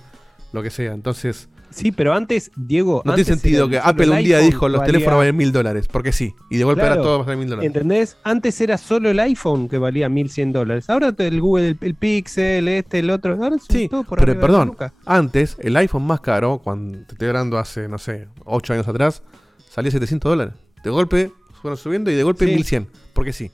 lo que sea. Entonces, Sí, pero antes, Diego. no tiene sentido que Apple un día dijo los valía- teléfonos valen mil dólares, porque sí. Y de golpe Claro. ahora todo va a valer mil dólares. ¿Entendés? Antes era solo el iPhone que valía 1100 dólares. Ahora el Google, el, el Pixel, este, el otro. Ahora Sí, todo por pero perdón, antes el iPhone más caro, cuando te estoy hablando hace, no sé, 8 años atrás, salía 700 dólares. De golpe fueron subiendo y de golpe Sí. 1100, porque sí.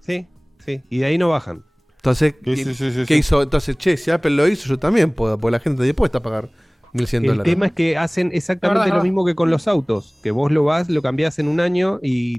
Sí, sí. Y de ahí no bajan. Entonces, Sí, ¿qué, sí, sí, sí, qué sí. hizo? Entonces, che, si Apple lo hizo, yo también puedo, porque la gente está dispuesta a pagar 1100 El dólares. tema es que hacen exactamente lo mismo que con los autos. Que vos lo vas, lo cambiás en un año y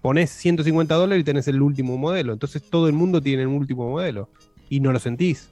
pones 150 dólares y tenés el último modelo. Entonces todo el mundo tiene un último modelo. Y no lo sentís.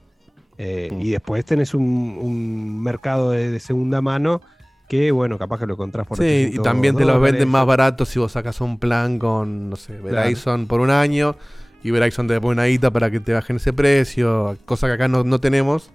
Eh, Mm. Y después tenés un, un mercado de, de segunda mano que, bueno, capaz que lo encontrás por Sí, y 800 también te los venden más baratos si vos sacas un plan con, no sé, Verizon por un año y Verizon te pone una guita para que te bajen ese precio, cosa que acá no, no tenemos.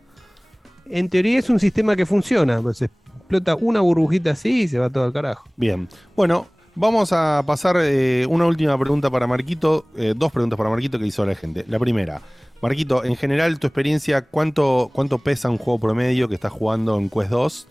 En teoría es un sistema que funciona. Pues se explota una burbujita así y se va todo al carajo. Bien. Bueno, vamos a pasar eh, una última pregunta para Marquito. eh, dos preguntas para Marquito que hizo la gente. La primera, Marquito, en general, tu experiencia, ¿cuánto, cuánto pesa un juego promedio que estás jugando en Quest 2?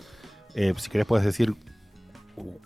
Eh, si querés, puedes decir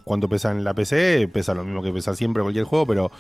cuánto pesa en la PC. Pesa lo mismo que pesa siempre cualquier juego, pero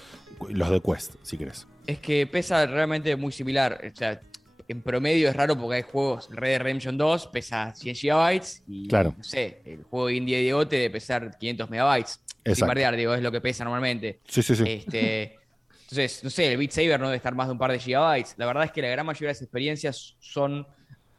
los de Quest, si querés. Es que pesa realmente muy similar. O sea, en promedio es raro porque hay juegos. Red Dead Redemption 2 pesa 100 GB y Claro. no sé, el juego Indie Dio te debe pesar 500 megabytes. Sin bardear, digo, es lo que pesa normalmente. Sí, sí, sí. Este, entonces, no sé, el Beat Saber no debe estar más de un par de gigabytes. La verdad es que la gran mayoría de las experiencias son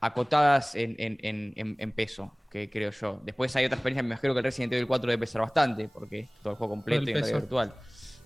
acotadas en, en- en- en- en peso, que creo yo. Después hay otras experiencias, me imagino que el Resident Evil 4 debe pesar bastante, porque es todo el juego completo el y en realidad virtual.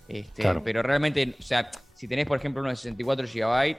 Este, Claro. Pero realmente, o sea, si tenés, por ejemplo, uno de 64 GB,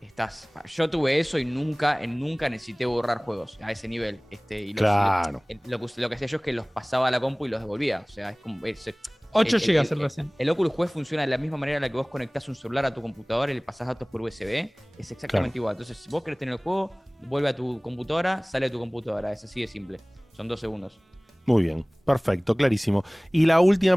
estás. Yo tuve eso y nunca, en nunca necesité borrar juegos a ese nivel. Este, y los- Claro. el- lo, que, lo que hacía yo es que los pasaba a la compu y los devolvía. O sea, es como. es- 8 el- el- gigas el- el recién. El Oculus Quest funciona de la misma manera en la que vos conectás un celular a tu computadora y le pasás datos por USB. Es exactamente igual. Entonces, si vos querés tener el juego, vuelve a tu computadora, sale a tu computadora. Es así de simple. Son dos segundos. Muy bien, perfecto, clarísimo. Y la última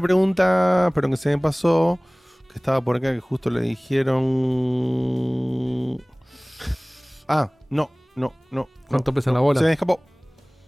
pregunta, pero que se me pasó, que estaba por acá, que justo le dijeron... Ah, no, no, no. ¿Cuánto no, pesa no, la bola? Se me escapó.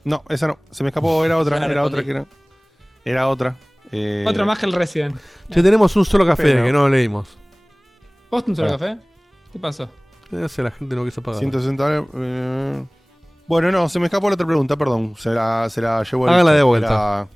No, esa no, se me escapó, era otra, era otra que era... Era otra. eh, Otro más que el Resident. Che, tenemos un solo café Pero- que no leímos. ¿Vos un solo Ah. café? ¿Qué pasó? No sé, la gente no quiso pagar. 160 dólares, eh, Bueno, no, se me escapó la otra pregunta, perdón. Se la, se la llevó el- Háganla de vuelta.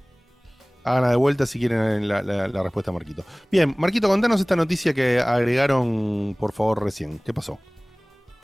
Háganla de vuelta si quieren la, respuesta Marquito. Bien, Marquito, contanos esta noticia que agregaron, por favor, recién. ¿Qué pasó?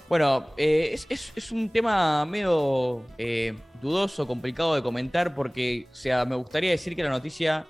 Bueno, eh, es, es- un tema medio eh, dudoso, complicado de comentar, porque, o sea, me gustaría decir que la noticia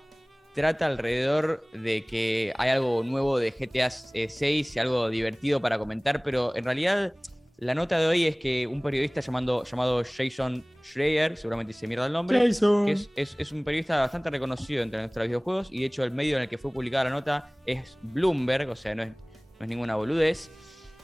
trata alrededor de que hay algo nuevo de GTA 6 y algo divertido para comentar, pero en realidad la nota de hoy es que un periodista llamando, llamado Jason Schreier, seguramente se mierda el nombre, Jason. que es, es- es un periodista bastante reconocido entre nuestros videojuegos y de hecho el medio en el que fue publicada la nota es Bloomberg, o sea, no es, no es ninguna boludez.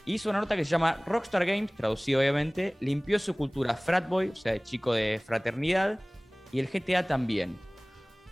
Hizo una nota que se llama Rockstar Games, traducido obviamente, limpió su cultura fratboy, o sea, de chico de fraternidad, y el GTA también.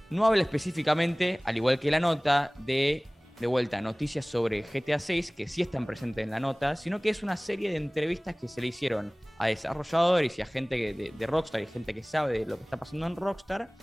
No habla específicamente, al igual que la nota, de, de vuelta, noticias sobre GTA 6, que sí están presentes en la nota, sino que es una serie de entrevistas que se le hicieron a desarrolladores y a gente de, de Rockstar y gente que sabe de lo que está pasando en Rockstar.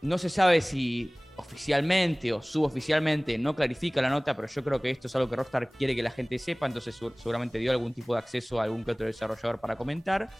No se sabe si oficialmente o suboficialmente no clarifica la nota, pero yo creo que esto es algo que Rockstar quiere que la gente sepa, entonces seguramente dio algún tipo de acceso a algún que otro desarrollador para comentar.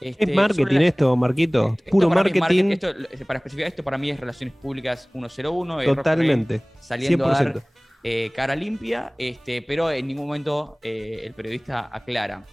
Este, Es marketing sobre la- esto, Marquito. esto Puro mí marketing. marketing. Esto, para especificar, esto para mí es Relaciones Públicas 101. eh, Totalmente. Saliendo a dar 100%. eh, cara limpia, este, pero en ningún momento eh, el periodista aclara.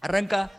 Arranca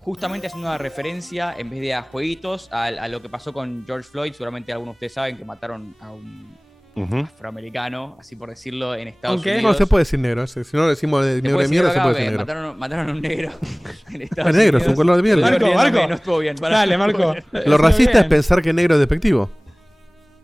justamente haciendo una referencia, en vez de a jueguitos, a, a lo que pasó con George Floyd. Seguramente algunos de ustedes saben que mataron a un afroamericano, así por decirlo, en Estados Aunque Unidos. no se puede decir negro. Si no lo decimos de negro de mierda, se puede decir negro. Mataron, mataron a un negro. en Estados Ah, negro, es un color de mierda. Marco, Marco. No estuvo bien. pará. Dale, Marco. Lo racista es pensar que negro es despectivo.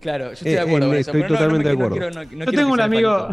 Claro, yo estoy Eh, de acuerdo eh, con eso. estoy no- no totalmente me- de no acuerdo. quiero- no- no Yo tengo un amigo.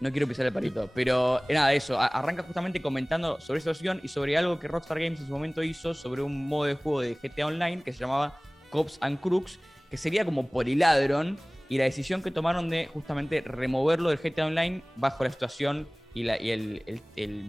No quiero pisar el palito. Pero eh, nada, eso. Arranca justamente comentando sobre esta situación y sobre algo que Rockstar Games en su momento hizo sobre un modo de juego de GTA Online que se llamaba Cops and Crooks, que sería como Poliladron. Y la decisión que tomaron de justamente removerlo del GTA Online bajo la situación y, la, y el, el- el,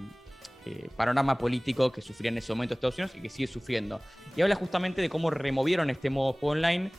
eh, panorama político que sufría en ese momento Estados Unidos y que sigue sufriendo. Y habla justamente de cómo removieron este modo juego online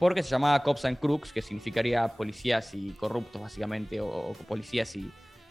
porque se llamaba Cops and Crooks, que significaría policías y corruptos, básicamente, o, o policías y.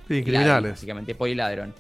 Sí, criminales. Básicamente, poliladron.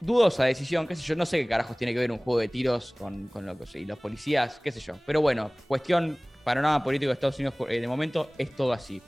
Dudosa decisión, qué sé yo, no sé qué carajos tiene que ver un juego de tiros con, con lo que y los policías, qué sé yo. Pero bueno, cuestión, panorama político de Estados Unidos eh, de momento es todo así.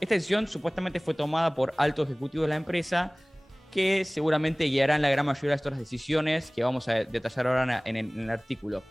Esta decisión supuestamente fue tomada por altos ejecutivos de la empresa que seguramente guiarán la gran mayoría de estas decisiones que vamos a detallar ahora en el, artículo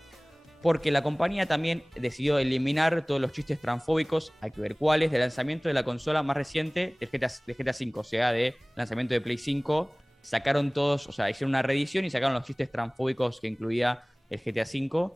porque la compañía también decidió eliminar todos los chistes transfóbicos, hay que ver cuáles, del lanzamiento de la consola más reciente de GTA, de GTA V, o sea, de lanzamiento de Play 5. Sacaron todos, o sea, hicieron una reedición y sacaron los chistes transfóbicos que incluía el GTA V.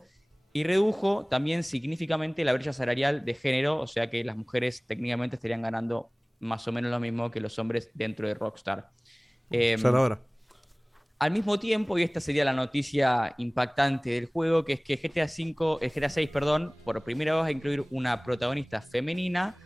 Y redujo también significativamente la brecha salarial de género, o sea que las mujeres técnicamente estarían ganando más o menos lo mismo que los hombres dentro de Rockstar. Hora. al mismo tiempo, y esta sería la noticia impactante del juego, que es que GTA V, eh, GTA 6, perdón, por primera vez va a incluir una protagonista femenina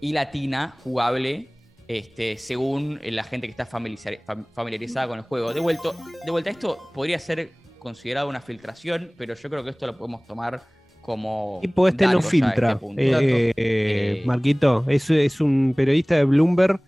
y latina jugable, este, según la gente que está familiarizada con el juego. De, vuelto, de vuelta, esto podría ser considerado una filtración, pero yo creo que esto lo podemos tomar como. Tipo, este no filtra. este punto. Eh, Eh, Marquito, es, es un periodista de Bloomberg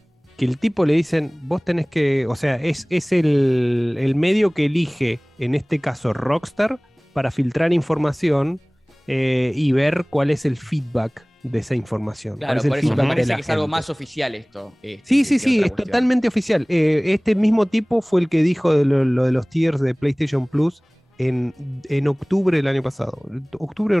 que el tipo le dicen, vos tenés que, o sea, es, es el, el medio que elige, en este caso Rockstar, para filtrar información eh, y ver cuál es el feedback de esa información. Claro, por eso me parece que es algo más oficial esto. este, Sí, sí, sí, es cuestión. totalmente oficial. Eh, este mismo tipo fue el que dijo de lo, lo de los tiers de PlayStation Plus en, en octubre del año pasado. Octubre o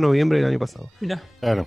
noviembre del año pasado. Claro.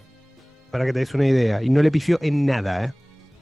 Para que te des una idea. Y no le pifió en nada, ¿eh?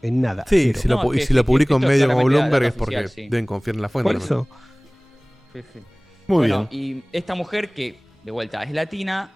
En nada. Sí, si lo, No, y que- si lo que en medio como Bloomberg es porque oficial, sí. deben confiar en la fuente. Por eso. Sí, sí. Muy Bueno, Y esta mujer que, de vuelta, es latina,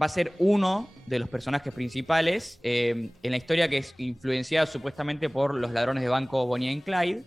va a ser uno de los personajes principales eh, en la historia que es influenciada supuestamente por los ladrones de banco Bonnie and Clyde.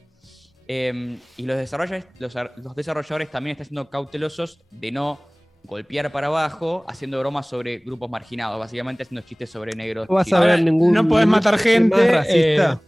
Eh, y los desarrolladores, los, ar- los desarrolladores también están siendo cautelosos de no golpear para abajo, haciendo bromas sobre grupos marginados, básicamente haciendo chistes sobre negros. No vas a ver Ahora, ningún. no podés matar gente. más racista. eh, matar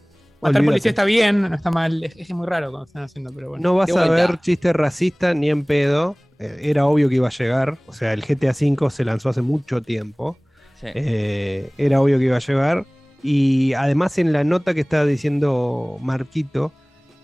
Olvídate. policía está bien, no está mal. Es, es muy raro cuando están haciendo, pero bueno. No vas a ver chiste racista ni en pedo. Eh, era obvio que iba a llegar. O sea, el GTA V se lanzó hace mucho tiempo. Sí. Eh, era obvio que iba a llegar. Y además en la nota que estaba diciendo Marquito,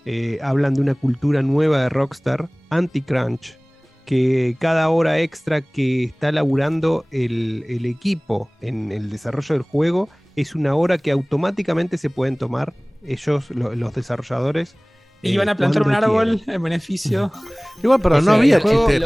eh, hablan de una cultura nueva de Rockstar, anti-crunch, que cada hora extra que está laburando el, el equipo en el desarrollo del juego es una hora que automáticamente se pueden tomar ellos, lo- los desarrolladores. Y eh, van a plantar un árbol en beneficio. Igual, pero no había chiste,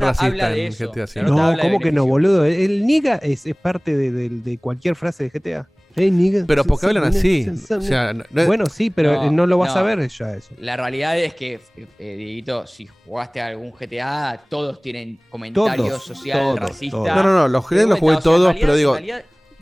racista en eso. GTA V. No, ¿cómo que no, boludo? El niga es, es parte de, de- de cualquier frase de GTA. Hey, nigga. Pero porque hablan así. O O sea, no- no- bueno, sí, pero No, no, lo vas no. a ver ya eso. La realidad es que, eh, Dieguito, si jugaste a algún GTA, todos tienen comentarios Todos, social, todos, racista. todos. No, no, no, los generales los jugué o sea, todos, realidad- pero digo,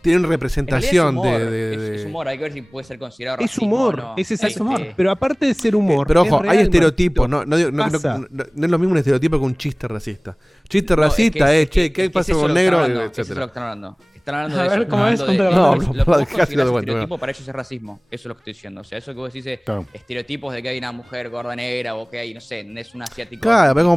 tienen representación es humor, de, de- es- de- es humor, hay que ver si puede ser considerado Es racismo humor, no. es Este, exacto. Pero aparte de ser humor. Pero ojo, es hay estereotipos, no, no, no, no- Pasa. no- no es lo mismo un estereotipo que un chiste racista. Chiste No, es que racista, es- eh, che, es ¿qué pasa es eso con lo que negro? están hablando, etcétera. Están hablando. A de ver, eso, ¿cómo es? de- lo- No, lo casi lo estereotipo para ellos es racismo. Eso es lo que estoy diciendo. O sea, eso que vos decís, Claro. estereotipos de que hay una mujer gorda negra o que hay, no sé, es un asiático. Claro, es como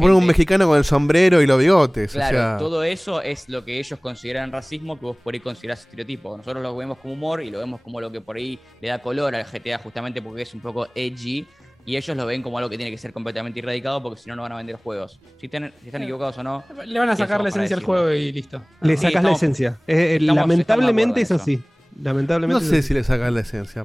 poner un mexicano con el sombrero y los bigotes. Claro, o sea, todo eso es lo que ellos consideran racismo, que vos por ahí considerás estereotipo. Nosotros lo vemos como humor y lo vemos como lo que por ahí le da color al GTA, justamente porque es un poco edgy. Y ellos lo ven como algo que tiene que ser completamente erradicado porque si no, no van a vender juegos. Si, están- si están equivocados o no. Le van a sacar la esencia al juego y listo. Le Sí, sacas la esencia. Eh, eh, estamos- lamentablemente es así. Lamentablemente no sé si le sacan la esencia.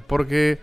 Porque,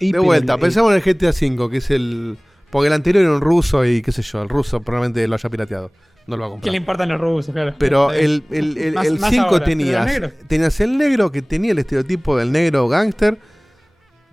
Y, de vuelta, el- pensamos en el GTA V, que es el. Porque el anterior era un ruso y qué sé yo, el ruso probablemente lo haya pirateado. No lo va a ¿Qué comprar. le importan los rusos? Claro. Pero el, el, el, más- el más 5 ahora, pero tenías, tenías el negro que tenía el estereotipo del negro gángster,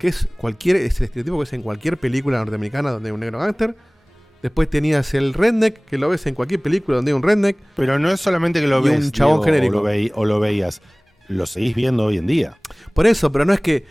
que es cualquier es el estereotipo que es en cualquier película norteamericana donde hay un negro gángster. Después tenías el redneck, que lo ves en cualquier película donde hay un redneck. Pero no es solamente que lo ves un chabón Diego, genérico. O lo, veí- o lo veías. Lo seguís viendo hoy en día. Por eso, pero no es que.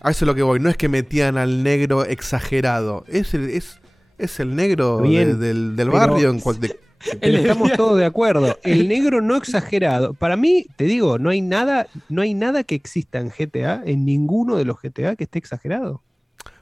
A eso es lo que voy. No es que metían al negro exagerado. Es el, es, es el negro de- del, del barrio. En cual- de- Pero estamos todos de acuerdo. El negro no exagerado. Para mí, te digo, no hay nada, no hay nada que exista en GTA, en ninguno de los GTA que esté exagerado.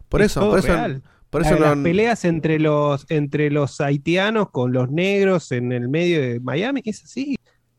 por Es eso, todo por eso, real. por eso La- no- las peleas entre los, entre los haitianos con los negros en el medio de Miami es así.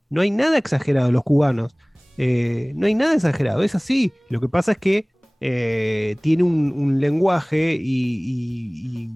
No hay nada exagerado, los cubanos. Eh, no hay nada exagerado, es así. Lo que pasa es que eh, tiene un, un lenguaje y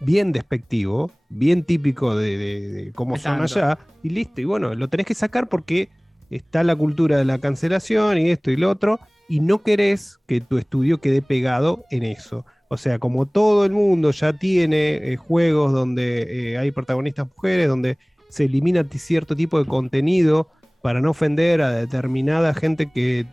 bien despectivo, bien típico de, de- de cómo son allá, y listo. Y bueno, lo tenés que sacar porque está la cultura de la cancelación y esto y lo otro, y no querés que tu estudio quede pegado en eso. O sea, como todo el mundo ya tiene eh, juegos donde eh, hay protagonistas mujeres, donde se elimina cierto tipo de contenido para no ofender a determinada gente que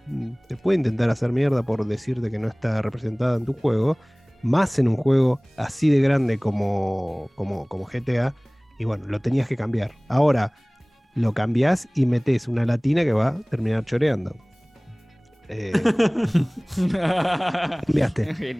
te puede intentar hacer mierda por decirte que no está representada en tu juego, más en un juego así de grande como, como, como GTA, y bueno, lo tenías que cambiar. Ahora, lo cambiás y metes una latina que va a terminar choreando. Eh, Cambiaste.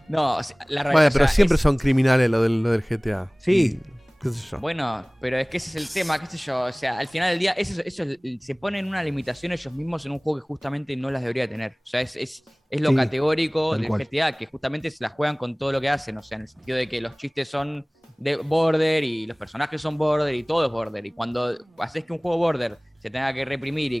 no, o sea, la realidad. O pero sea, siempre es- son criminales lo del, lo del GTA. Sí. Y- qué sé yo. Bueno, pero es que ese es el tema, qué sé yo. O sea, al final del día, eso, eso es- se ponen una limitación ellos mismos en un juego que justamente no las debería tener. O sea, es, es, es lo Sí, categórico del cual. GTA, que justamente se la juegan con todo lo que hacen. O sea, en el sentido de que los chistes son de border y los personajes son border y todo es border. Y cuando haces que un juego border se tenga que reprimir y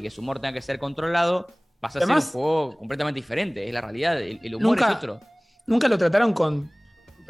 que su humor tenga que ser controlado, vas a Además- hacer un juego completamente diferente. Es la realidad, el, el humor Nunca- es otro. Nunca lo trataron con.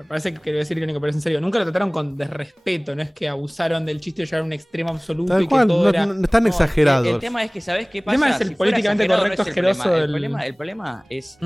Me parece que quería decir irónico, pero es en serio. Nunca lo trataron con desrespeto. No es que abusaron del chiste de llegar a un extremo absoluto Tal y que cual, todo no, era. no- no están No, exagerados. El, el tema es que, ¿sabes qué El pasa? tema es el Si políticamente correcto no es el asqueroso problema. El del- problema, el problema es.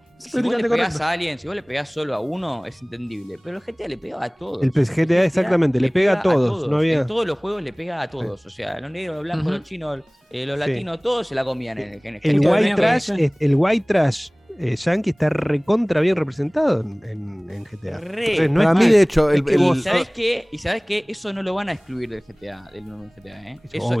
Si vos le pegás correcto. a alguien, si vos le pegás solo a uno, es entendible. Pero el GTA le pegaba a todos. El GTA, exactamente, le pega a todos, no había- En todos los juegos le pega a todos. O sea, los negros, los blancos, Ujú. los chinos, eh, los Sí. latinos, todos se la comían en el, en el GTA. white trash, es- el white trash eh, yankee está recontra bien representado en, en- en GTA. Re. Entonces, no es Para mí, que- de hecho, es el- que el- vos- ¿Y sabes qué? ¿Y sabes qué? Eso no lo van a excluir del GTA, del nuevo GTA, ¿eh? Eso-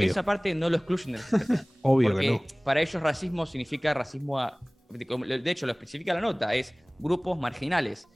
esa parte no lo excluyen del GTA. Obvio porque que no. para ellos racismo significa racismo a... De hecho, lo especifica la nota, es grupos marginales.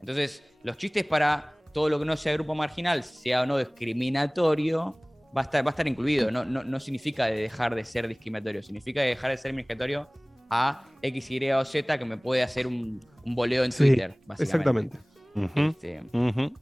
Entonces, los chistes para todo lo que no sea grupo marginal, sea o no discriminatorio, va a estar, va a estar incluido. No, no, no significa de dejar de ser discriminatorio, significa de dejar de ser discriminatorio a X, Y o Z que me puede hacer un, un boleo en Sí, Twitter, básicamente. exactamente. Este, ujú.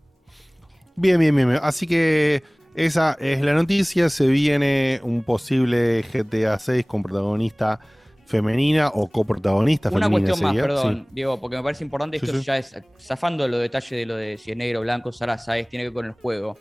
Bien, bien, bien, bien. Así que esa es la noticia. Se viene un posible GTA 6 con protagonista femenina o coprotagonista Una femenina. cuestión más, perdón, Sí. Diego, porque me parece importante, Sí, esto sí. ya es zafando los detalles de lo de si es negro, blanco, Sarasa, es, tiene que ver con el juego.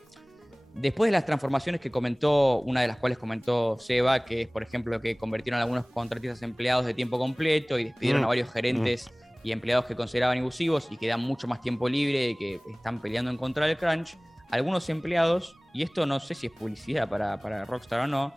Después de las transformaciones que comentó, una de las cuales comentó Seba, que es, por ejemplo, que convirtieron a algunos contratistas empleados de tiempo completo y despidieron Mm, a varios gerentes y empleados que consideraban abusivos y que dan mucho más tiempo libre y que están peleando en contra del crunch, algunos empleados, y esto no sé si es publicidad para, para Rockstar o no,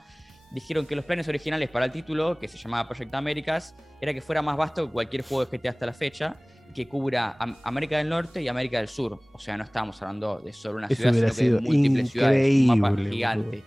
dijeron que los planes originales para el título, que se llamaba Project Americas, era que fuera más vasto que cualquier juego de GTA hasta la fecha, que cubra Am- América del Norte y América del Sur. O sea, no estábamos hablando de solo una Eso ciudad, sino que de múltiples ciudades, un mapa gigante.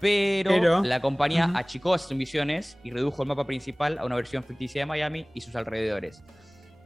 Pero, Pero- la compañía achicó esas ambiciones y redujo el mapa principal a una versión ficticia de Miami y sus alrededores.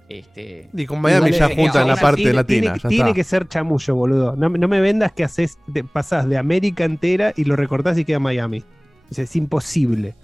Este, Y con Miami ya juntan la parte tiene, latina. tiene- ya tiene está. que ser chamullo, boludo. No, me- no me vendas que haces, te, pasás de América entera y lo recortás y queda Miami. O sea, es imposible.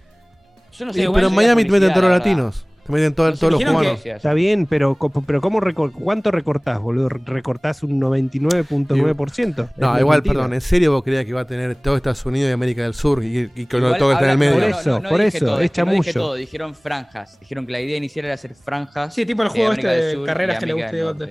Yo no Sí, igual pero Miami te meten todos los latinos. Te meten todo- todos los cubanos. que- Está bien, pero, pero ¿cómo recor- ¿cuánto recortás, boludo? Recortás un 99.9%. No, Es igual, mentira. perdón, ¿en serio vos creías que iba a tener todo Estados Unidos y América del Sur y, y que Igual todo que está en el medio? Por eso, no por eso, todo, es que no dije chamullo. todo, dijeron franjas. Dijeron que la idea inicial era hacer franjas. Sí, tipo el de juego este de Sur y carreras que le gusta.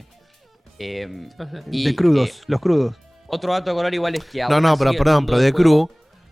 Eh, De y, de crudos, eh, los crudos. otro dato de color igual es que No, no, pero perdón, pero de Crew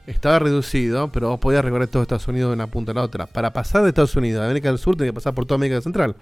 estaba reducido, pero vos podías recorrer todo Estados Unidos de una punta a la otra. Para pasar de Estados Unidos a América del Sur, tenías que pasar por toda América Central.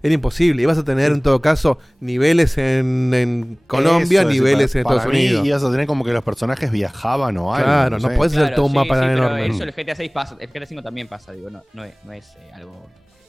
Era imposible. Ibas a tener, en todo caso, niveles en, en Colombia, Eso niveles para- en Estados para mí Unidos. ibas a tener como que los personajes viajaban o algo. Claro, no sé. podés hacer todo un sí, mapa sí, enorme. Eso el GTA 6 pasa, el GTA 5 también pasa, digo, no, no es, no es eh, algo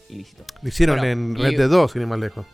ilícito. Lo hicieron Bueno, en Red Dead 2, sin ir más lejos.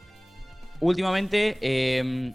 Últimamente, eh,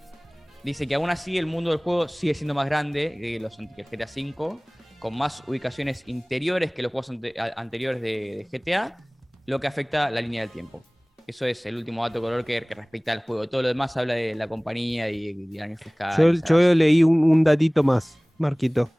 dice que aún así el mundo del juego sigue siendo más grande que, los, que el GTA 5, con más ubicaciones interiores que los juegos ante- anteriores de, de GTA, lo que afecta la línea del tiempo. Eso es el último dato color que, que respecta al juego. Todo lo demás habla de la compañía y, y años fiscales. Yo, leí un, un datito más, Marquito.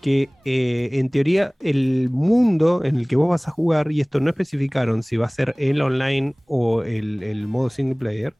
Que eh, en teoría el mundo en el que vos vas a jugar, y esto no especificaron si va a ser el online o el, el modo single player,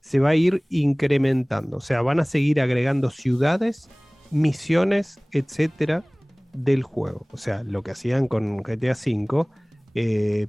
se va a ir incrementando. O sea, van a seguir agregando ciudades, misiones, etcétera, del juego. O sea, lo que hacían con GTA V, eh,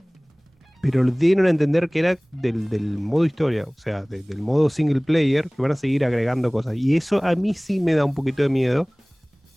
pero lo dieron a entender que era del, del modo historia, o sea, de- del modo single player, que van a seguir agregando cosas. Y eso a mí sí me da un poquito de miedo,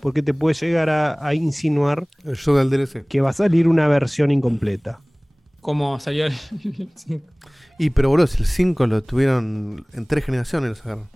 porque te puede llegar a, a insinuar El show del DLC. que va a salir una versión incompleta. Como salió el. Y pero boludo, si el 5 lo tuvieron en tres generaciones, lo sacaron.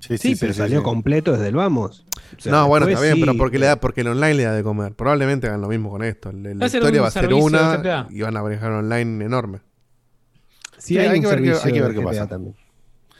Sí, pero salió completo desde el vamos. O sea, no, bueno, está bien, sí, pero porque, le da, porque el online le da de comer. Probablemente hagan lo mismo con esto. La, historia va a ser una y van a manejar online enorme. Sí, hay, hay un que ver qué- servicio hay que ver de qué GTA pasa. también.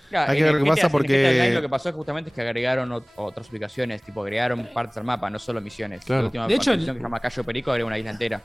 Claro, Hay que ver qué pasa porque- Online lo que pasó justamente es que agregaron ot- otras ubicaciones, tipo agregaron partes al mapa, no solo misiones. Claro. La última De hecho, el- que se llama Cayo Perico agrega una isla entera.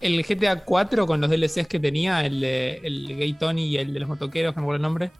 El GTA 4 con los DLCs que tenía, el, el Gay Tony y el de los motoqueros, que no me acuerdo el nombre,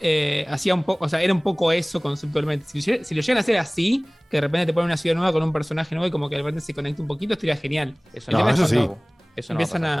eh, hacía un poco, o sea, era un poco eso conceptualmente. Si, lo llegan a hacer así, que de repente te ponen una ciudad nueva con un personaje nuevo y como que de repente se conecta un poquito, estaría genial. Eso no, eso sí. cuando Eso no va a empiezan, pasar.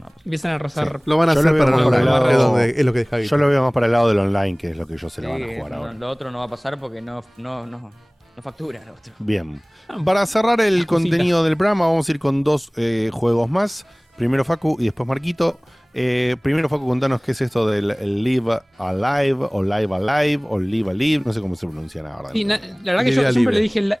a, empiezan a rozar. Lo van a Yo hacer para más el lado- es, donde- es lo que deja Yo lo veo más para el lado del online, que es lo que ellos se lo van a Sí, jugar no, ahora. Lo otro no va a pasar porque no, no, no, no factura lo otro. Bien. Para cerrar el contenido del programa, vamos a ir con dos eh, juegos más. Primero Facu y después Marquito. Eh, primero Facu, contanos qué es esto del el Live Alive, o Live Alive, o Live Alive, no sé cómo se pronuncia. Sí, na- la verdad que yo Live siempre le dije la-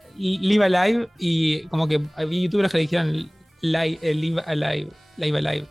Live Alive y como que había youtubers que le dijeron li- eh, Live Alive, Live Alive.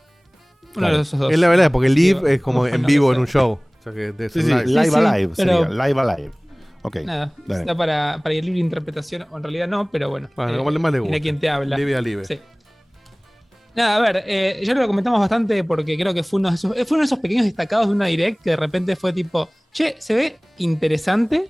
Uno Claro. de esos dos. Es la verdad, porque live Sí, es como ¿cómo fue en vivo en un show. O sea que Sí, sí, live. Live Alive pero- sería, Live Alive. Ok. Nada, dale. está para, para ir libre interpretación, o en realidad no, pero bueno. Bueno, eh, como más le mira quién te habla. Live Alive. Sí. Nada, a ver, eh, ya lo comentamos bastante porque creo que fue uno, de esos, fue uno de esos pequeños destacados de una direct que de repente fue tipo, che, se ve interesante,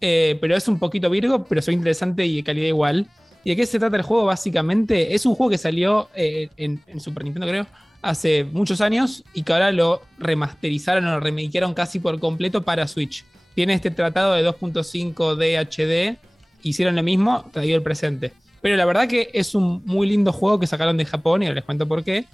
eh, pero es un poquito Virgo, pero se ve interesante y de calidad igual. ¿Y de qué se trata el juego? Básicamente, es un juego que salió eh, en, en Super Nintendo, creo, hace muchos años y que ahora lo remasterizaron o lo remakearon casi por completo para Switch. Tiene este tratado de 2.5 DHD, hicieron lo mismo, traído el presente. Pero la verdad que es un muy lindo juego que sacaron de Japón y ahora les cuento por qué.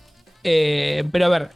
Eh, pero a ver,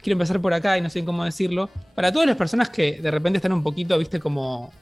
quiero empezar por acá y no sé cómo decirlo. Para todas las personas que de repente están un poquito, viste, como.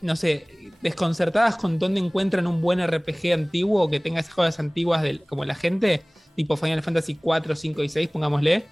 No sé, desconcertadas con dónde encuentran un buen RPG antiguo que tenga esas cosas antiguas del- como la gente, tipo Final Fantasy 4, 5 y 6, pongámosle.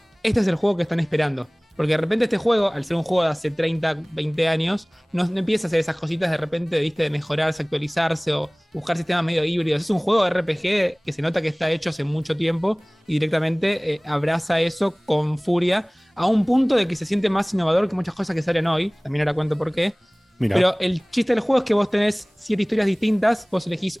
Este es el juego que están esperando. Porque de repente este juego, al ser un juego de hace 30, 20 años, no, no empieza a hacer esas cositas de repente, viste, de mejorarse, actualizarse o buscar sistemas medio híbridos. Es un juego de RPG que se nota que está hecho hace mucho tiempo y directamente eh, abraza eso con furia a un punto de que se siente más innovador que muchas cosas que salen hoy. También ahora cuento por qué. Pero el chiste del juego es que vos tenés siete historias distintas, vos elegís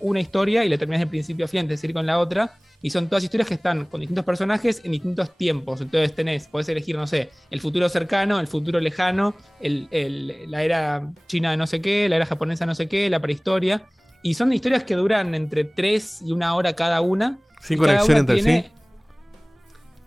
una historia y la terminás de principio a fin, antes de seguir con la otra. Y son todas historias que están con distintos personajes en distintos tiempos. Entonces tenés, podés elegir, no sé, el futuro cercano, el futuro lejano, el- el- la era china de no sé qué, la era japonesa no sé qué, la prehistoria. Y son historias que duran entre 3 y una hora cada una. ¿Sin conexión entre sí?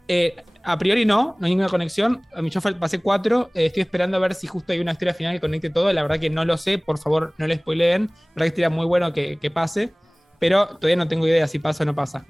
eh, a priori no, no hay ninguna conexión. A mí yo pasé cuatro. eh, estoy esperando a ver si justo hay una historia final que conecte todo. La verdad que no lo sé. Por favor, no le spoileen. La verdad que sería muy bueno que, que pase. Pero todavía no tengo idea si pasa o no pasa.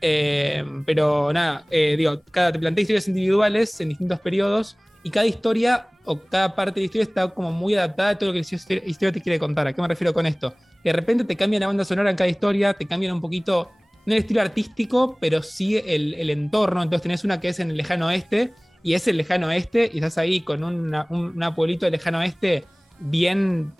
Eh, pero nada, eh, digo, cada, te plantea historias individuales en distintos periodos. Y cada historia o cada parte de la historia está como muy adaptada a todo lo que la historia te quiere contar. ¿A qué me refiero con esto? De repente te cambian la banda sonora en cada historia, te cambian un poquito no el estilo artístico, pero sí el, el entorno. Entonces tenés una que es en el lejano oeste, y es el lejano oeste, y estás ahí con una- un una pueblito del lejano oeste bien,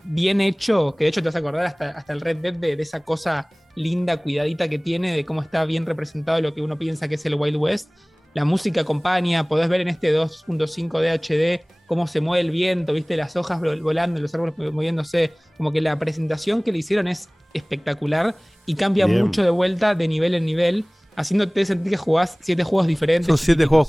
bien hecho, que de hecho te vas a acordar hasta, hasta el Red Dead de, de esa cosa linda, cuidadita que tiene, de cómo está bien representado lo que uno piensa que es el Wild West. La música acompaña, podés ver en este 2.5 DHD cómo se mueve el viento, viste las hojas vol- volando, los árboles moviéndose, como que la presentación que le hicieron es espectacular y cambia Bien. mucho de vuelta de nivel en nivel, haciéndote sentir que jugás siete juegos diferentes. Son siete juegos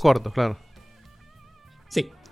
cortos, claro.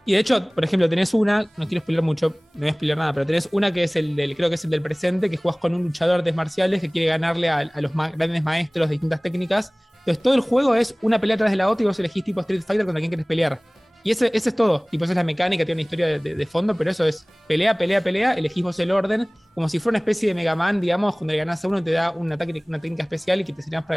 Y de hecho, por ejemplo, tenés una, no quiero spoiler mucho, no voy a spoiler nada, pero tenés una que es el del, creo que es el del presente, que jugás con un luchador de artes marciales que quiere ganarle a, los ma- grandes maestros de distintas técnicas. Entonces todo el juego es una pelea tras de la otra y vos elegís tipo Street Fighter contra quién querés pelear. Y ese, ese es todo. Tipo, esa es la mecánica, tiene una historia de, de- de fondo, pero eso es pelea, pelea, pelea, elegís vos el orden, como si fuera una especie de Mega Man, digamos, cuando le ganás a uno te da un ataque, una técnica especial y que te sirve para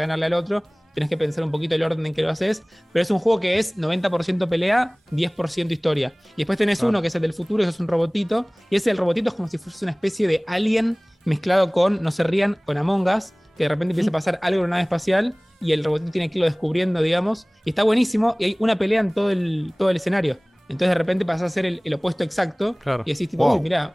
ganarle al otro. Tenés que pensar un poquito el orden en que lo haces, pero es un juego que es 90% pelea, 10% historia. Y después tenés uno que es el del futuro, que es un robotito, y ese del robotito es como si fuese una especie de alien mezclado con, no se rían, con Among Us, que de repente empieza a pasar algo en una nave espacial y el robotito tiene que irlo descubriendo, digamos, y está buenísimo, y hay una pelea en todo el, todo el escenario. Entonces de repente pasás a ser el, el opuesto exacto Claro. y decís tipo, Wow. uy, mira,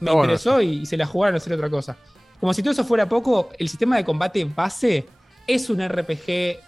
me Está bueno interesó y, y se la jugaron a hacer otra cosa. Como si todo eso fuera poco, el sistema de combate base es un RPG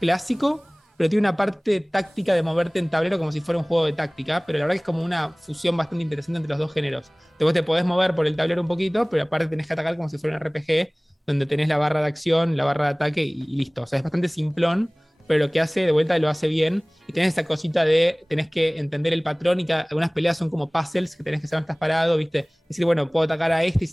clásico, pero tiene una parte táctica de moverte en tablero como si fuera un juego de táctica, pero la verdad que es como una fusión bastante interesante entre los dos géneros. Después te podés mover por el tablero un poquito, pero aparte tenés que atacar como si fuera un RPG, donde tenés la barra de acción, la barra de ataque y, listo. O sea, es bastante simplón, pero lo que hace de vuelta lo hace bien. Y tenés esa cosita de tenés que entender el patrón y cada, algunas peleas son como puzzles que tenés que saber dónde estás parado, ¿viste? Decir, bueno, puedo atacar a este, si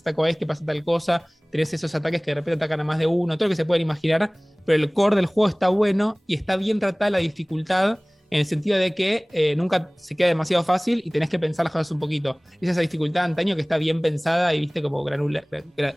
ataco a este pasa tal cosa. Tenés esos ataques que de repente atacan a más de uno, todo lo que se pueden imaginar. Pero el core del juego está bueno y está bien tratada la dificultad en el sentido de que eh, nunca se queda demasiado fácil y tenés que pensar las cosas un poquito. Es esa dificultad antaño que está bien pensada y viste como granula, gra-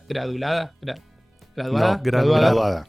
graduada. No, graduada.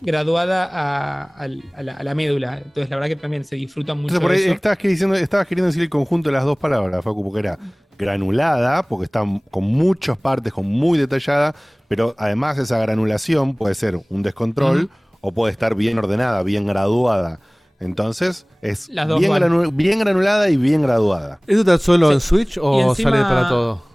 graduada a, la, a la médula. Entonces, la verdad que también se disfruta mucho. Entonces, por ahí de eso. estabas, que diciendo, estabas queriendo decir el conjunto de las dos palabras, Facu, porque era granulada, porque está con muchas partes, con muy detallada, pero además esa granulación puede ser un descontrol o puede estar bien ordenada, bien graduada. Entonces, es Las dos bien, van. granu- bien granulada y bien graduada. ¿Esto está solo en Switch o encima- sale para todo?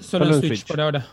Solo, en Switch, por ahora.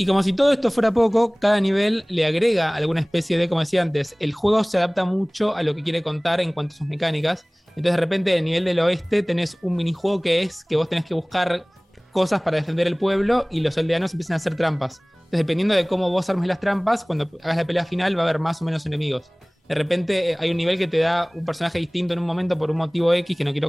Y como si todo esto fuera poco, cada nivel le agrega alguna especie de, como decía antes, el juego se adapta mucho a lo que quiere contar en cuanto a sus mecánicas. Entonces de repente en el nivel del oeste tenés un minijuego que es que vos tenés que buscar cosas para defender el pueblo y los aldeanos empiezan a hacer trampas. Entonces dependiendo de cómo vos armes las trampas, cuando hagas la pelea final va a haber más o menos enemigos. De repente eh, hay un nivel que te da un personaje distinto en un momento por un motivo X que no quiero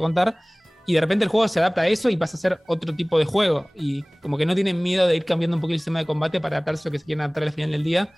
contar. Y de repente el juego se adapta a eso y pasa a ser otro tipo de juego. Y como que no tienen miedo de ir cambiando un poquito el sistema de combate para adaptarse a lo que se quieren adaptar al final del día.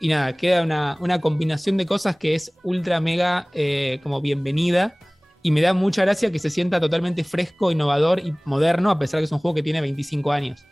Y nada, queda una, una combinación de cosas que es ultra mega eh, como bienvenida. Y me da mucha gracia que se sienta totalmente fresco, innovador y moderno, a pesar de que es un juego que tiene 25 años.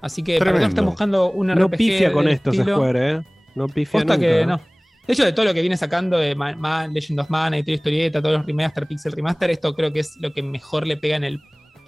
Así que para están buscando un No pifia con esto estilo- Square, ¿eh? No pifia nunca, que ¿eh? no. De hecho, de todo lo que viene sacando de Ma- Ma- Legend of Mana y Toy Historieta, todos los remaster, Pixel Remaster, esto creo que es lo que mejor le pega en el,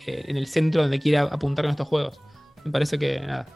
eh, en el centro donde quiera apuntar con estos juegos. Me parece que nada.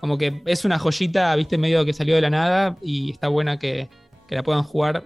Como que es una joyita, viste, medio que salió de la nada y está buena que, que la puedan jugar.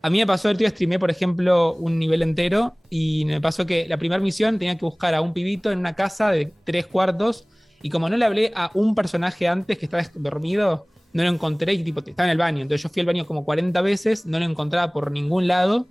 A mí me pasó el tío streamé, por ejemplo, un nivel entero y me pasó que la primera misión tenía que buscar a un pibito en una casa de tres cuartos y como no le hablé a un personaje antes que estaba dormido, no lo encontré y tipo, estaba en el baño. Entonces yo fui al baño como 40 veces, no lo encontraba por ningún lado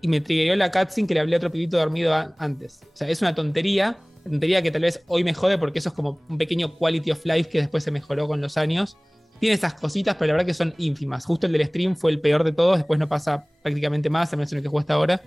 y me triggeró la cutscene que le hablé a otro pibito dormido a- antes. O sea, es una tontería, tontería que tal vez hoy me jode porque eso es como un pequeño quality of life que después se mejoró con los años. Tiene esas cositas, pero la verdad que son ínfimas. Justo el del stream fue el peor de todos, después no pasa prácticamente más, al menos en el que juego hasta ahora.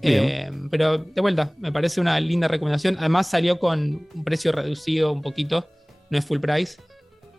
Eh, pero de vuelta, me parece una linda recomendación. Además salió con un precio reducido un poquito, no es full price,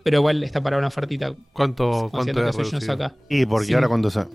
pero igual está para una ofertita. ¿Cuánto, cuánto que es acá. Y porque Sí. ahora cuánto sa-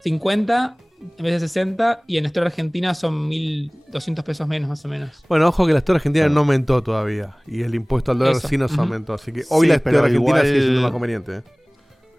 50 en vez de 60 y en Store Argentina son 1200 pesos menos más o menos. Bueno, ojo que la historia argentina no aumentó todavía. Y el impuesto al dólar Eso. sí nos aumentó. Así que hoy Sí, la historia argentina igual- sigue siendo más conveniente. ¿eh?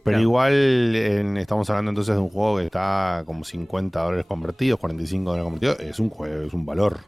Pero Claro. igual en- estamos hablando entonces de un juego que está como 50 dólares convertidos, 45 dólares convertidos. Es un juego, es un valor.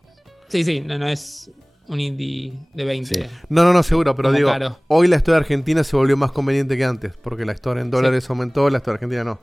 Sí, sí, no, no es un indie de 20. No, no, no, seguro, pero Como digo, caro. hoy la historia argentina se volvió más conveniente que antes. Porque la historia en dólares aumentó, la historia argentina no.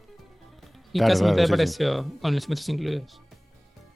Y Claro, casi claro, mitad de sí, con los impuestos incluidos.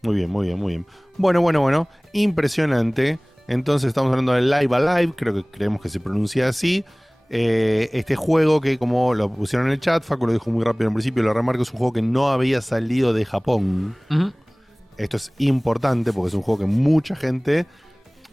Muy bien, muy bien, muy bien. Bueno, bueno, bueno. Impresionante. Entonces estamos hablando de Live Alive, creo que creemos que se pronuncia así. Eh, este juego que como lo pusieron en el chat, Facu lo dijo muy rápido en principio, lo remarco, es un juego que no había salido de Japón. Esto es importante porque es un juego que mucha gente,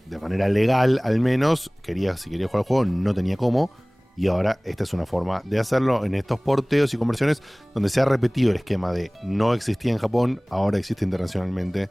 de manera legal al menos, quería, si quería jugar el juego, no tenía cómo. Y ahora esta es una forma de hacerlo en estos porteos y conversiones donde se ha repetido el esquema de no existía en Japón, ahora existe internacionalmente.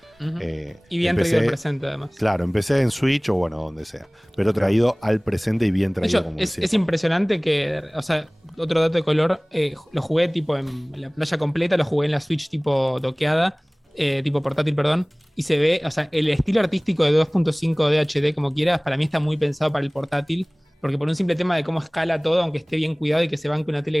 Eh, Y bien empecé- traído al presente, además. Claro, empecé en Switch o bueno, donde sea. Pero traído al presente y bien traído hecho, como es, es impresionante que, o sea, otro dato de color, eh, lo jugué tipo en la playa completa, lo jugué en la Switch tipo doqueada, eh, tipo portátil, perdón, y se ve, o sea, el estilo artístico de 2.5 de HD, como quieras, para mí está muy pensado para el portátil, porque por un simple tema de cómo escala todo, aunque esté bien cuidado y que se banque una tele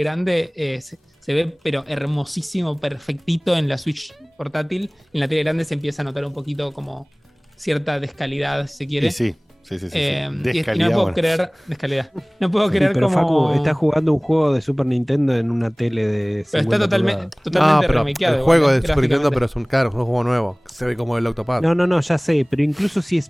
grande, eh, se, ve pero hermosísimo, perfectito en la Switch portátil, en la tele grande se empieza a notar un poquito como cierta descalidad, si se quiere. Sí, sí, sí, sí, sí. Eh, y- no Descalidad, puedo creer, descalidad. No puedo Sí, creer pero cómo. Facu está jugando un juego de Super Nintendo en una tele de. Pero está 50 totalmente, totalmente Ah, pero remakeado. el juego de Super Nintendo, pero es un, claro, es un juego nuevo. Se ve como el Octopad. No, no, no, ya sé, pero incluso si es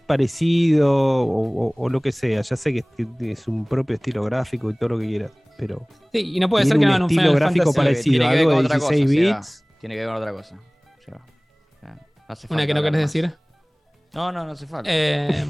parecido o, o- o lo que sea, ya sé que es- un propio estilo gráfico y todo lo que quieras, pero. Sí, y no puede ser que un no hagan un estilo Final gráfico Fantasy. parecido, Tiene que ver algo con de otra cosa, 16 Seba. bits. Tiene que ver con otra cosa. O sea, no Una que no querés más. decir. No, no, no hace falta. Eh,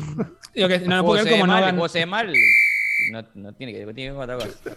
digo que El no, no puedo cómo no hagan. ve mal. No, no tiene que tiene que ver con otra cosa.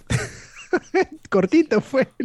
Cortito fue.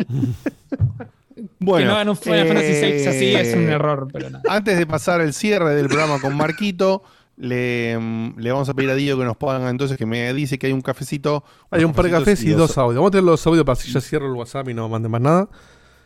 que no hagan un Final Fantasy VI así es un eh, error, pero no. Antes de pasar el cierre del programa con Marquito, le, mm, le vamos a pedir a Dio que nos ponga entonces que me dice que hay un cafecito. Hay un par de cafés y dos audios. Vamos a tener los audios para si ya cierro el WhatsApp y no mande más nada.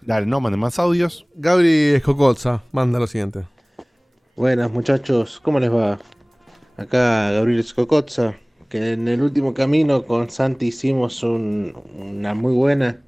Dale, no manden más audios. Gabri Escocolza, manda lo siguiente. Buenas muchachos, ¿cómo les va? Acá Gabriel Scocotza, que en el último camino con Santi hicimos un- una muy buena.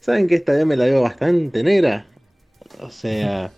¿Saben que esta vez me la veo bastante negra? O sea,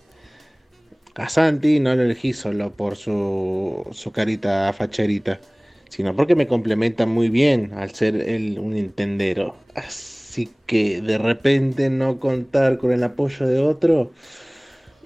a Santi no lo elegí solo por su, su carita facherita, sino porque me complementa muy bien al ser él un Nintendero. Así que de repente no contar con el apoyo de otro.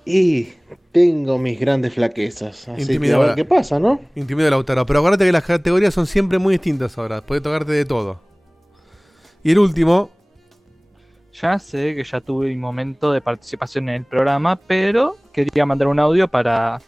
Y tengo mis grandes flaquezas. Así que a ver qué pasa, ¿no? Intimida Lautaro. Pero acuérdate que las categorías son siempre muy distintas ahora. Puede tocarte de todo. Y el último. Ya sé que ya tuve mi momento de participación en el programa, pero quería mandar un audio para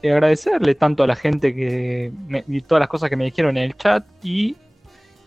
eh, agradecerle tanto a la gente que me, y todas las cosas que me dijeron en el chat y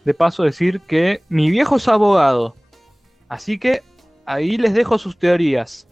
de paso decir que mi viejo es abogado. Así que ahí les dejo sus teorías.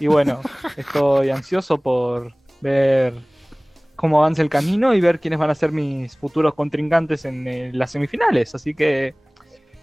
Y bueno, estoy ansioso por ver cómo avanza el camino y ver quiénes van a ser mis futuros contrincantes en eh, las semifinales. Así que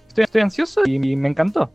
estoy, estoy ansioso y, y me encantó.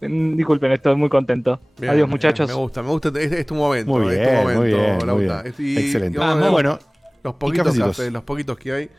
Disculpen, estoy muy contento. Bien, Adiós, bien, muchachos. Me gusta, me gusta. Es, es tu momento. Muy es bien, tu momento, muy bien, muy. Y- Excelente. y vamos a ver Vamos. Bueno, los poquitos cafés, los poquitos que hay.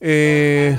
Eh,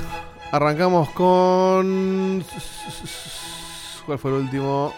arrancamos con. ¿Cuál fue el último?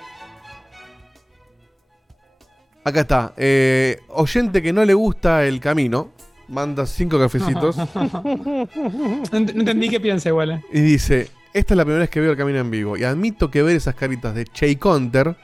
Acá está. Eh, oyente que no le gusta el camino. Manda cinco cafecitos. no, ent- no entendí qué piensa igual. eh. Y dice, esta es la primera vez que veo el camino en vivo. Y admito que ver esas caritas de Che Counter,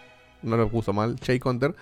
no lo puso mal, Che Counter,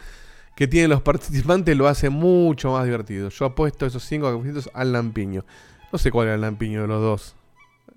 que tienen los participantes lo hace mucho más divertido. Yo apuesto esos cinco cafecitos al lampiño. No sé cuál era el lampiño de los dos.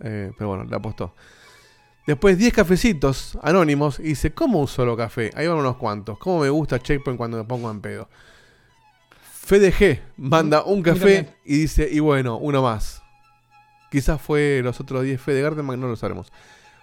eh, pero bueno, le apostó. Después 10 cafecitos anónimos y dice, ¿cómo un solo café? Ahí van unos cuantos. ¿Cómo me gusta Checkpoint cuando me pongo en pedo? Fede G manda un café y dice, y bueno, uno más. Quizás fue los otros 10 Fede Gartenman, no lo sabemos.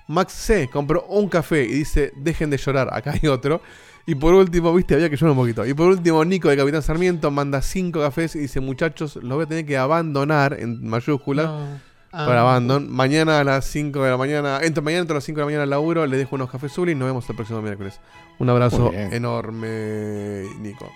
Max C compró un café y dice, dejen de llorar, acá hay otro. Y por último, viste, había que llorar un poquito. Y por último, Nico de Capitán Sarmiento manda 5 cafés y dice, muchachos, los voy a tener que abandonar en mayúscula. Ah. Para abandon. Mañana a las 5 de la mañana. Entro, mañana entro a las 5 de la mañana al laburo. Le dejo unos cafés y nos vemos el próximo miércoles. Un abrazo enorme, Nico.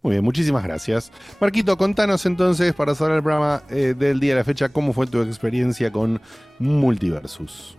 Muy bien, muchísimas gracias. Marquito, contanos entonces, para cerrar el programa eh, del día de la fecha, cómo fue tu experiencia con Multiversus.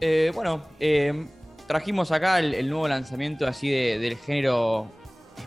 Eh, bueno, eh, trajimos acá el, el nuevo lanzamiento así de- del género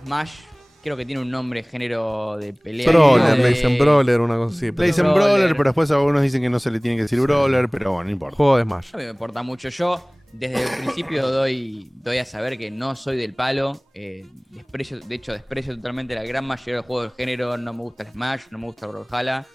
Smash. Creo que tiene un nombre, género de pelea. Brawler, de- le dicen Brawler, una cosa así. Le dicen Brawler. Brawler, pero después algunos dicen que no se le tiene que decir Brawler, pero bueno, no importa. Juego de Smash. A mí me importa mucho. Yo desde el principio doy, doy a saber que no soy del palo. eh, desprecio, de hecho, desprecio totalmente la gran mayoría de los juegos del género. No me gusta el Smash, no me gusta el Brawlhalla.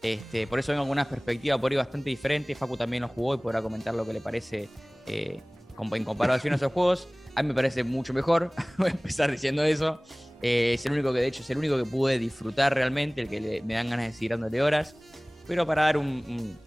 Este, por eso vengo con una perspectiva por ahí bastante diferente. Facu también lo jugó y podrá comentar lo que le parece eh, en comparación a esos juegos. A mí me parece mucho mejor. Voy a empezar diciendo eso. Eh, es el único que, de hecho, es el único que pude disfrutar realmente, el que le- me dan ganas de seguir dándole horas. Pero para dar un- un,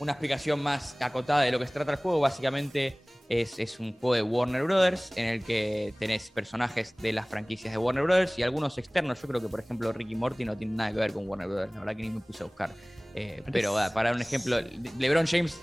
una explicación más acotada de lo que se trata el juego, básicamente es, es un juego de Warner Brothers en el que tenés personajes de las franquicias de Warner Brothers y algunos externos. Yo creo que, por ejemplo, Ricky Morty no tiene nada que ver con Warner Brothers, la verdad que ni me puse a buscar. Eh, pero para dar un ejemplo, LeBron James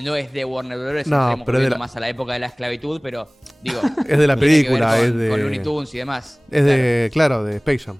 no es de Warner Brothers, No, estaremos pero es de la- más a la época de la esclavitud, pero digo. Es de la película, con- es de. Con Looney Tunes y demás. Es de, claro, de Space Jam.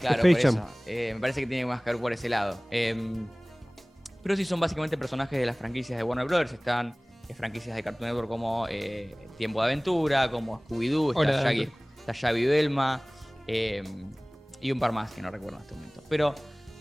Claro, Space por Jam. eso. Eh, me parece que tiene más que ver por ese lado. Eh, pero sí son básicamente personajes de las franquicias de Warner Brothers. Están eh, franquicias de Cartoon Network como eh, Tiempo de Aventura, como Scooby-Doo, está Shaggy, está Shaggy y Velma, eh, y un par más que no recuerdo en este momento. Pero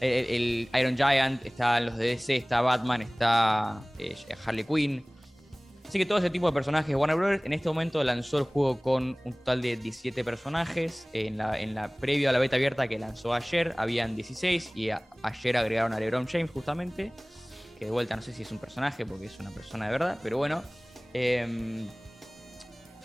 el, Iron Giant, están los de DC, está Batman, está eh, Harley Quinn. Así que todo ese tipo de personajes Warner Bros. en este momento lanzó el juego con un total de 17 personajes. En la, en la previo a la beta abierta que lanzó ayer habían 16 y ayer agregaron a LeBron James justamente. Que de vuelta no sé si es un personaje porque es una persona de verdad, pero bueno. em,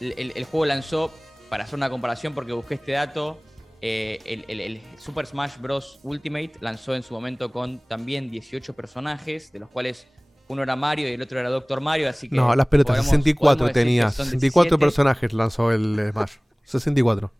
el juego lanzó, para hacer una comparación porque busqué este dato, eh, el, el- el Super Smash Bros. Ultimate lanzó en su momento con también 18 personajes, de los cuales uno era Mario y el otro era Doctor Mario, así que... No, las pelotas, podemos- 64 podemos decir tenía. que son 64 17. personajes lanzó el eh, Smash. 64.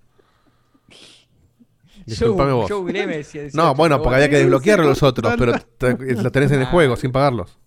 Yo- Disculpame vos. yo googleé, me decía 18, no, bueno, porque había que desbloquear los otros, pero te- lo tenés en el juego sin pagarlos.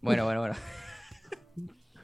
Bueno, bueno, bueno.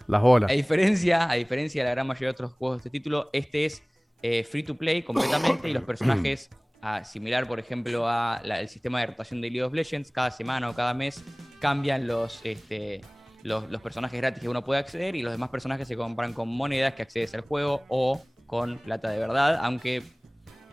Las bolas. A diferencia, a diferencia de la gran mayoría de otros juegos de este título, este es eh, free to play completamente y los personajes, ah, similar por ejemplo a el sistema de rotación de League of Legends, cada semana o cada mes cambian los, este, los, los personajes gratis que uno puede acceder y los demás personajes se compran con monedas que accedes al juego o con plata de verdad, aunque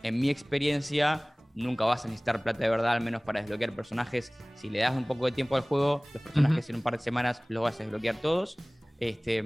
en mi experiencia nunca vas a necesitar plata de verdad, al menos para desbloquear personajes. Si le das un poco de tiempo al juego, los personajes en un par de semanas los vas a desbloquear todos. Este,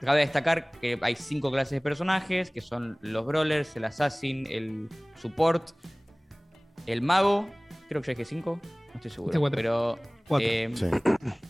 cabe destacar que hay cinco clases de personajes, que son los brawlers, el assassin, el support, el mago. Creo que ya dije cinco, no estoy seguro. Cuatro. Pero Cuatro. eh, Sí.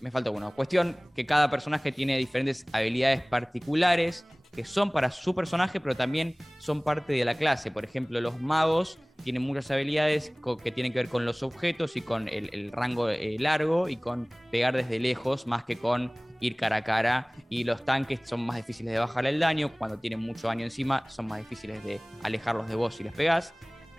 me falta uno. Cuestión que cada personaje tiene diferentes habilidades particulares que son para su personaje, pero también son parte de la clase. Por ejemplo, los magos tienen muchas habilidades que tienen que ver con los objetos y con el, el rango eh, largo y con pegar desde lejos más que con ir cara a cara. Y los tanques son más difíciles de bajar el daño. Cuando tienen mucho daño encima, son más difíciles de alejarlos de vos si les pegás.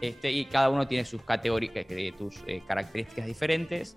Este, y cada uno tiene sus categorías, tus eh, características diferentes,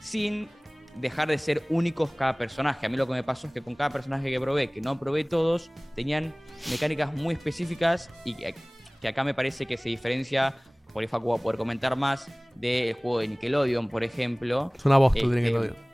sin dejar de ser únicos cada personaje. A mí lo que me pasó es que con cada personaje que probé, que no probé todos, tenían mecánicas muy específicas y que, que acá me parece que se diferencia, por ahí Facu va a poder comentar más, del juego de Nickelodeon, por ejemplo. Es una bosta Este, de Nickelodeon.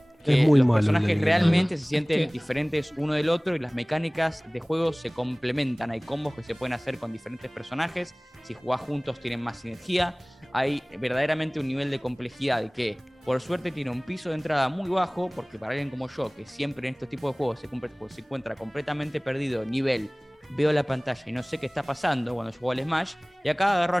Que Es muy los malo personajes realmente se sienten diferentes uno del otro y las mecánicas de juego se complementan. Hay combos que se pueden hacer con diferentes personajes. Si jugás juntos tienen más sinergia. Hay verdaderamente un nivel de complejidad de que por suerte tiene un piso de entrada muy bajo porque para alguien como yo que siempre en estos tipos de juegos se, cumple- se encuentra completamente perdido nivel veo la pantalla y no sé qué está pasando cuando yo juego al Smash y acá agarro a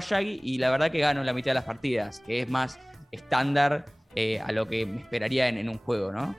Shaggy y la verdad que gano la mitad de las partidas que es más estándar eh, a lo que me esperaría en, en un juego, ¿no?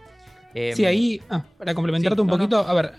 Eh, Sí, ahí, ah, para complementarte sí, un no, no. poquito, a ver,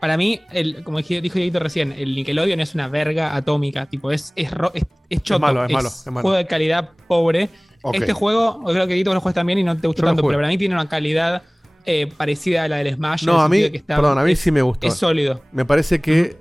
para mí, el, como dije- dijo Dieguito recién, el Nickelodeon es una verga atómica, tipo, es, es, ro- es, es choto, malo, es malo, es malo. juego de calidad pobre. Este juego, creo que Dieguito lo juegas también y no te gustó Yo tanto, pero para mí tiene una calidad eh, parecida a la del Smash. No, a mí, que está- perdón, a mí es- sí me gustó. Es sólido. Me parece que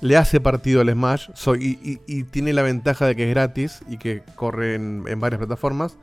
le hace partido al Smash soy, y, y- y tiene la ventaja de que es gratis y que corre en, en varias plataformas.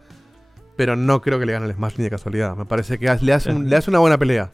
Pero no creo que le gane al Smash ni de casualidad. Me parece que le hace, un- le hace una buena pelea.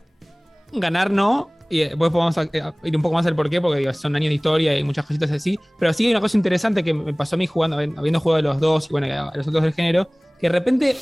ganar no, y después podemos a- a ir un poco más al porqué, porque digo, son años de historia y muchas cositas así. Pero sí hay una cosa interesante que me pasó a mí jugando, habiendo jugado a los dos y bueno, a los otros del género, que de repente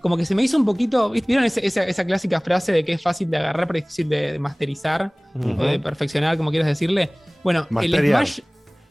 como que se me hizo un poquito, ¿viste? ¿vieron esa, esa clásica frase de que es fácil de agarrar pero difícil de, de masterizar o de perfeccionar, como quieras decirle? Bueno, el. Smash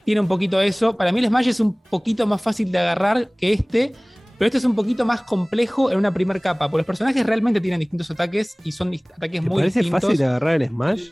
tiene un poquito eso. Para mí el Smash es un poquito más fácil de agarrar que este, pero este es un poquito más complejo en una primera capa, porque los personajes realmente tienen distintos ataques y son ataques ¿Te muy parece distintos. fácil de agarrar el Smash?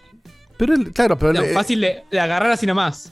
Pero el- claro, pero No, el- fácil de, de agarrar así nomás.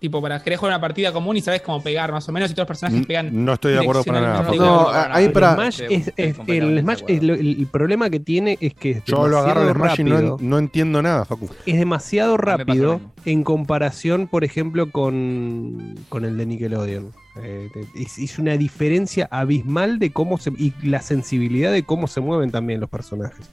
Tipo, para querer jugar una partida común y sabes cómo pegar más o menos y todos los personajes pegan. no estoy de acuerdo para nada. No, ahí El para. Smash, es, es- el, Smash es lo- el problema que tiene es que es Yo lo agarro el Smash y no, rápido. no entiendo nada, Facu. es demasiado rápido en comparación, por ejemplo, con, con el de Nickelodeon. Eh, es una diferencia abismal de cómo se. y la sensibilidad de cómo se mueven también los personajes.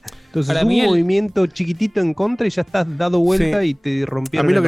Entonces, Para un mí el- movimiento chiquitito en contra y ya estás dado vuelta Sí. y te A rompieron mí lo el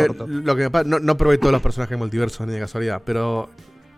que, lo no, no probé todos los personajes multiversos ni de casualidad, pero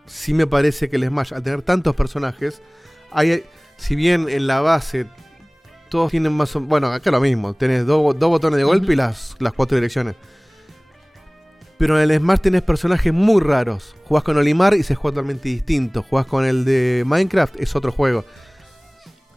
sí me parece que el Smash, al tener tantos personajes, hay, si bien en la base todos tienen más o bueno, acá lo mismo, tenés dos, dos botones de golpe y las, las cuatro direcciones. Pero en el Smash tenés personajes muy raros. Jugás con Olimar y se juega totalmente distinto. Jugás con el de Minecraft, es otro juego.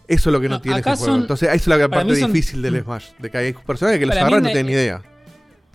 Eso es lo que no, No, tiene acá este juego. son- Entonces, ahí es la parte son- difícil del Smash. De que hay personajes que los agarran y no tienen ni idea.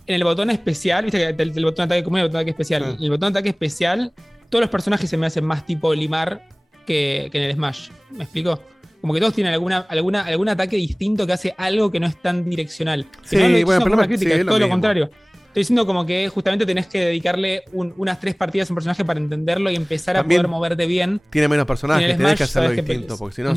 En el botón especial, viste que el, el botón de ataque común y el botón de ataque especial. Sí. En el botón de ataque especial, todos los personajes se me hacen más tipo limar que, que en el Smash. ¿Me explico? Como que todos tienen alguna, alguna, algún ataque distinto que hace algo que no es tan direccional. Sí, no bueno, pero no- crítica, es es lo todo lo contrario. Estoy diciendo como que justamente tenés que dedicarle un- unas tres partidas a un personaje para entenderlo y empezar También a poder moverte bien. Tiene menos personajes, el tenés Smash que hacerlo que distinto, porque si no.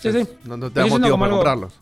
Sí, sí. no, no te da motivo para algo- comprarlos.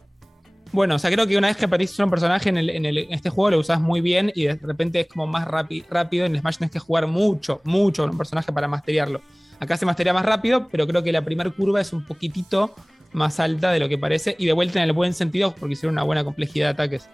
Bueno, o sea, creo que una vez que aprendiste un personaje en, el- en el- en este juego lo usás muy bien y de repente es como más rápido. En Smash tenés que jugar mucho, mucho con un personaje para masterearlo. Acá se masterea más rápido, pero creo que la primera curva es un poquitito más alta de lo que parece y de vuelta en el buen sentido porque hicieron una buena complejidad de ataques.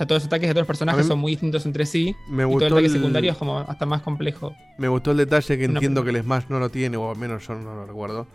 Sea, todos los ataques de todos los personajes son muy distintos entre sí me y todo gustó el ataque el- secundario es como hasta más complejo. Me gustó el detalle que Una entiendo que el Smash no lo tiene, o al menos yo no lo recuerdo.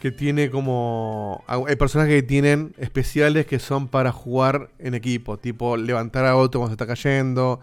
Que tiene como. Hay personajes que tienen especiales que son para jugar en equipo, tipo levantar a otro cuando se está cayendo,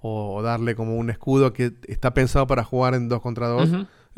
o darle como un escudo que está pensado para jugar en dos contra dos.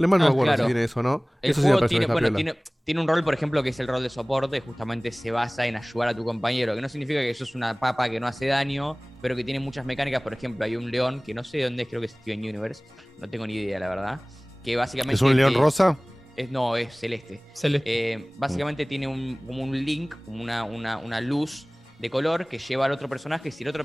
El Smash no Ah, me acuerdo claro. si tiene eso no. El eso juego tiene, bueno, tiene, tiene un rol, por ejemplo, que es el rol de soporte, justamente se basa en ayudar a tu compañero, que no significa que eso es una papa que no hace daño, pero que tiene muchas mecánicas, por ejemplo, hay un león, que no sé de dónde es, creo que es Steven Universe, no tengo ni idea, la verdad, que básicamente... ¿Es un león rosa? es- no, es celeste. Celeste. Eh, básicamente tiene un, como un link, como una, una, una luz de color que lleva al otro personaje. Y si el otro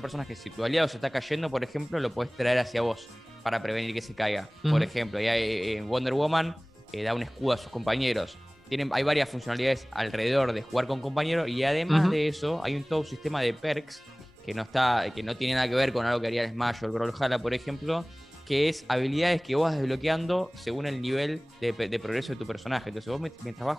personaje, si tu aliado se está cayendo, por ejemplo, lo puedes traer hacia vos para prevenir que se caiga. Por ejemplo, y hay, eh, Wonder Woman eh, da un escudo a sus compañeros. Tienen, hay varias funcionalidades alrededor de jugar con compañeros y además de eso hay un todo un sistema de perks que no está, que no tiene nada que ver con algo que haría el Smash o el Brawlhalla, por ejemplo, que es habilidades que vos vas desbloqueando según el nivel de, de progreso de tu personaje. Entonces vos mientras vas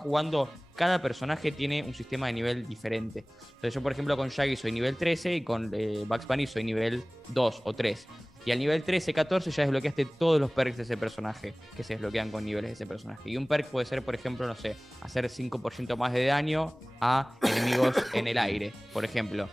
jugando, cada personaje tiene un sistema de nivel diferente. Entonces yo, por ejemplo, con Shaggy soy nivel 13 y con eh, Bugs Bunny soy nivel 2 o 3. Y al nivel 13, 14 ya desbloqueaste todos los perks de ese personaje que se desbloquean con niveles de ese personaje. Y un perk puede ser, por ejemplo, no sé, hacer 5% más de daño a enemigos en el aire, por ejemplo.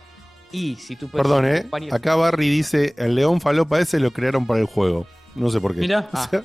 Y si tú Perdón, eh. Acá Barry dice: el león falopa ese lo crearon para el juego. No sé por qué. Mira, O sea,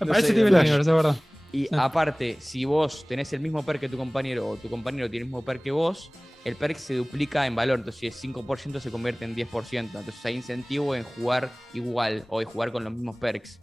me parece Steven Universe, es verdad. Y aparte, si vos tenés el mismo perk que tu compañero o tu compañero tiene el mismo perk que vos, el perk se duplica en valor. Entonces, si es 5%, se convierte en 10%. Entonces, hay incentivo en jugar igual o en jugar con los mismos perks.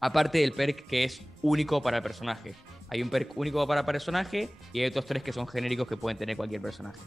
Aparte del perk que es único para el personaje. Hay un perk único para el personaje y hay otros tres que son genéricos que pueden tener cualquier personaje.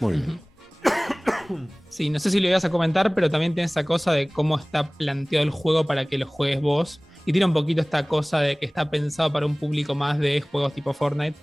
Muy bien. Sí, no sé si lo ibas a comentar, pero también tiene esa cosa de cómo está planteado el juego para que lo juegues vos. Y tiene un poquito esta cosa de que está pensado para un público más de juegos tipo Fortnite.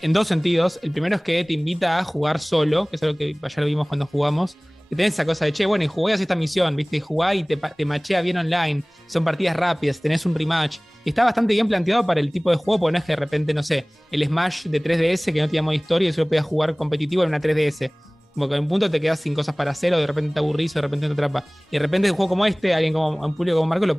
En dos sentidos. El primero es que te invita a jugar solo, que es algo que lo vimos cuando jugamos. Y tenés esa cosa de, che, bueno, y jugué esta misión, ¿viste? Jugá y te, te machea bien online. Son partidas rápidas, tenés un rematch. Y está bastante bien planteado para el tipo de juego, porque no es que de repente, no sé, el Smash de 3DS que no tenía modo historia y solo podías jugar competitivo en una 3DS. Como que en un punto te quedas sin cosas para hacer, o de repente te aburrís, o de repente te atrapa. Y de repente un juego como este, alguien como un público como Marco lo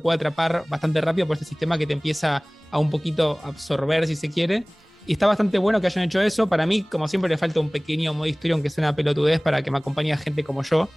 puede atrapar bastante rápido por este sistema que te empieza a un poquito absorber, si se quiere. Y está bastante bueno que hayan hecho eso. Para mí, como siempre, le falta un pequeño modo historia, aunque sea una pelotudez, para que me acompañe a gente como yo.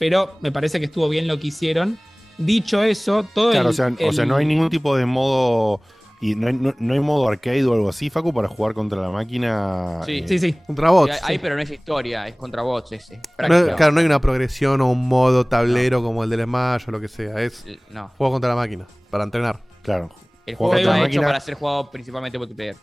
Pero me parece que estuvo bien lo que hicieron. Dicho eso, todo Claro, el, o sea, o sea, no hay ningún tipo de modo. Y no hay, no, no hay modo arcade o algo así, Facu, para jugar contra la máquina. Sí, eh, Contra bots. Hay, hay, pero no es historia, es contra bots. Es, es No, claro, no hay una progresión o un modo tablero como el del Smash o lo que sea. Es no. juego contra la máquina, para entrenar. Claro. El Juego juego contra está la hecho máquina. para ser jugado principalmente multiplayer.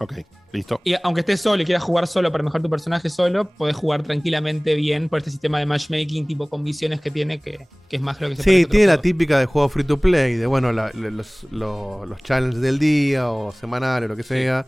Ok, listo. Y aunque estés solo y quieras jugar solo para mejorar tu personaje solo, podés jugar tranquilamente bien por este sistema de matchmaking, tipo con misiones que tiene, que, que es más lo que se Sí, tiene la típica de juego free to play, de bueno, la- los, los, los challenges del día o semanales, lo que sea,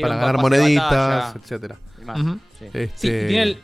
para ganar moneditas, etcétera. Este, Sí, y tiene el,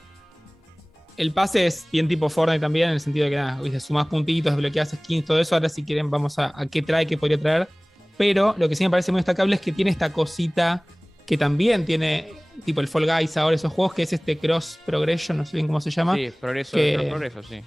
el pase es bien tipo Fortnite también, en el sentido de que nada, sumás puntitos, desbloqueas skins, todo eso. Ahora, si quieren, vamos a, a qué trae, qué podría traer. Pero lo que sí me parece muy destacable es que tiene esta cosita que también tiene, tipo el Fall Guys ahora, esos juegos, que es este Cross Progression, no sé bien cómo se llama. Sí, progreso, que- progreso, sí.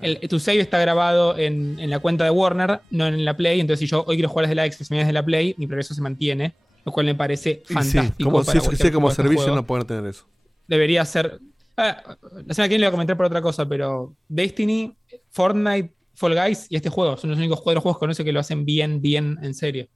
el- tu save está grabado en, en la cuenta de Warner, no en la Play. Entonces, si yo hoy quiero jugar desde la Xbox y me desde la Play, mi progreso se mantiene. Lo cual me parece y sí, fantástico. como, para si, cualquier si como este servicio juego no pueden tener eso. debería ser. Ah, la semana que viene le voy a comentar por otra cosa, pero Destiny, Fortnite, Fall Guys y este juego son los únicos cuatro juegos que conoce que lo hacen bien, bien en serio.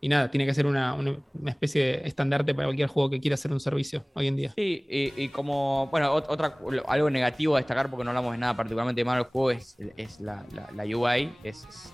Y nada, tiene que ser una, una- especie de estandarte para cualquier juego que quiera hacer un servicio hoy en día. Sí, y, y como, bueno, ot- otra, algo negativo a destacar porque no hablamos de nada particularmente malo del juego es, es la, la- la UI, es, es,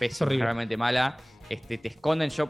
es realmente mala. Este, te esconden, yo,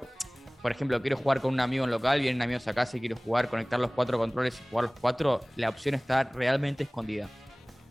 por ejemplo, quiero jugar con un amigo en local, vienen amigos a casa y quiero jugar, conectar los cuatro controles y jugar los cuatro, la opción está realmente escondida.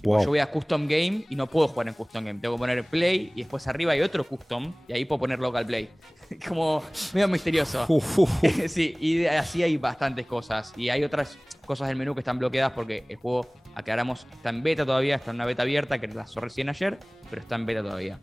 Wow. Yo voy a Custom Game y no puedo jugar en Custom Game. Tengo que poner Play y después arriba hay otro Custom y ahí puedo poner Local Play. Como medio misterioso. sí, y así hay bastantes cosas. Y hay otras cosas del menú que están bloqueadas porque el juego, aclaramos, está en beta todavía, está en una beta abierta que lanzó recién ayer, pero está en beta todavía.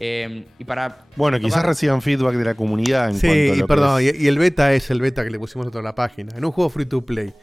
Eh, y para. Bueno, quizás reciban feedback de la comunidad en Sí, cuanto a y lo perdón, que es- y, y el beta es el beta que le pusimos nosotros a la página. En un juego free to play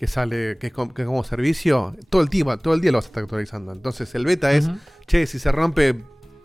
que sale, que es, com- que es como servicio, todo el tiempo, todo el día lo vas a estar actualizando. Entonces el beta es, che, si se rompe,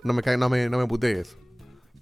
no me cae, no me, no me putees.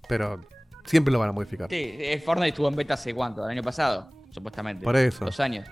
Pero siempre lo van a modificar. Sí, eh, Fortnite estuvo en beta hace cuánto, el año pasado, supuestamente. Por eso. Dos años.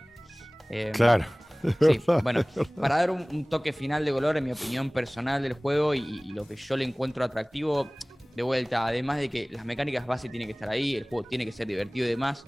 Eh, Claro. Sí, bueno, para dar un, un toque final de color, en mi opinión personal del juego y, y lo que yo le encuentro atractivo, de vuelta, además de que las mecánicas base tienen que estar ahí, el juego tiene que ser divertido y demás.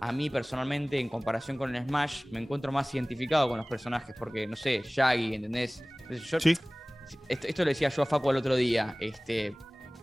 A mí personalmente, en comparación con el Smash, me encuentro más identificado con los personajes, porque no sé, Shaggy, ¿entendés? Yo- Sí. Esto, esto lo decía yo a Facu el otro día. Este,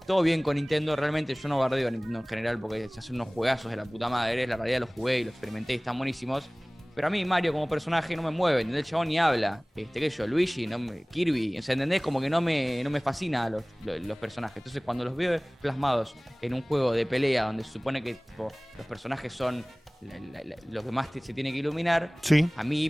todo bien con Nintendo, realmente yo no bardeo a Nintendo en general porque se hacen unos juegazos de la puta madre. La realidad los jugué y los experimenté y están buenísimos. Pero a mí Mario como personaje no me mueve, ¿entendés? El chabón ni habla. Este, sé yo, Luigi, no me- Kirby, o sea, ¿entendés? Como que no me, no me fascina los, los- los personajes. Entonces cuando los veo plasmados en un juego de pelea donde se supone que tipo, los personajes son la- la- la- lo que más te- se tiene que iluminar, Sí. a mí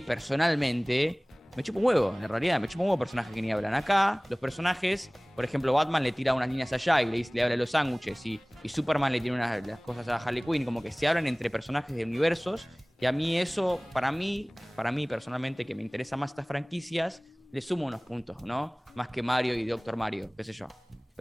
personalmente me chupa un huevo, en realidad, me chupa un huevo personajes que ni hablan. Acá, los personajes, por ejemplo, Batman le tira unas líneas allá y le, le habla a los sándwiches, y, y Superman le tira unas las cosas a Harley Quinn, como que se hablan entre personajes de universos, y a mí eso, para mí, para mí personalmente, que me interesa más estas franquicias, le sumo unos puntos, ¿no? Más que Mario y Doctor Mario, qué sé yo.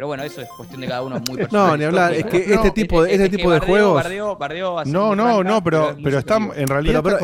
Pero bueno, eso es cuestión de cada uno muy personal. No, ni hablar, es que este tipo de- es- este es que tipo de bardeo- juegos- bardeo- bardeo así No, no, franca, no, pero, pero está, en realidad Pero-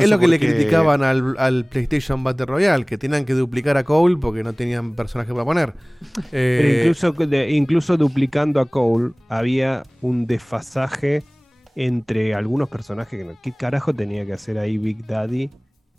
es, lo que le criticaban al, al PlayStation Battle Royale, que tenían que duplicar a Cole porque no tenían personaje para poner. Eh, Pero incluso, de- incluso duplicando a Cole, había un desfasaje entre algunos personajes. que no- ¿Qué carajo tenía que hacer ahí Big Daddy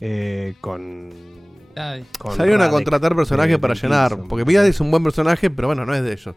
eh, con, con Salieron a contratar personajes de- para llenar. Porque Daddy es un buen personaje, pero bueno, no es de ellos.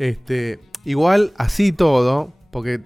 Este, igual, así todo, porque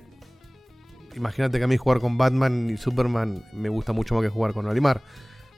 imagínate que a mí jugar con Batman y Superman me gusta mucho más que jugar con Olimar.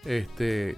Este,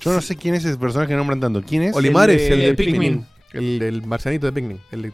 Yo no sé quién es ese personaje que nombran tanto. ¿Quién es? Olimar El es el de Pikmin. Pikmin. El, el marcianito de Pikmin. El, el-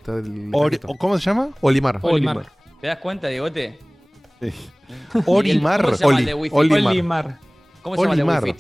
Ori- ¿Cómo se llama? Olimar. Olimar. ¿Te das cuenta, Diegote? Olimar. ¿Cómo se llama el Oli- de Wi-Fi? Olimar. Olimar. ¿Cómo se llama Olimar. Wi-Fi?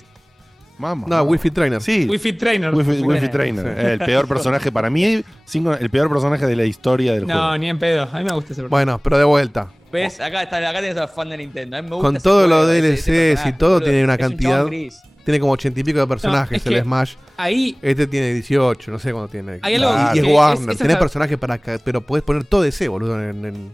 Vamos. No, Wi-Fi Trainer. Sí. Wi-Fi Trainer. Wi-Fi, Wi-Fi Trainer. El peor personaje para mí, cinco- el peor personaje de la historia del No, juego. ni en pedo. A mí me gusta ese personaje. Bueno, pero de vuelta. ¿Ves? Acá, está, acá tienes al fan de Nintendo. A mí me gusta Con ese todos juego, los ese- ese DLCs y personaje, todo, boludo. tiene una Es un cantidad. chabón gris. Tiene como ochenta y pico de personajes es el que Smash. ahí- Este tiene 18, no sé cuánto tiene. Hay algo y es que es- Warner. es Tenés hasta- personajes para. ca- Pero podés poner todo ese, boludo. En, en-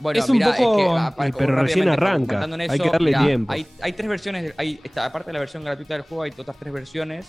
Bueno, Es un mirá, poco- es que, ah, Eh, pero recién arranca, en hay que darle mirá, tiempo. Hay, hay tres versiones, hay, esta, aparte de la versión gratuita del juego, hay otras tres versiones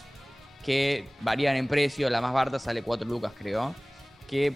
que varían en precio. La más barata sale 4 lucas, creo. Que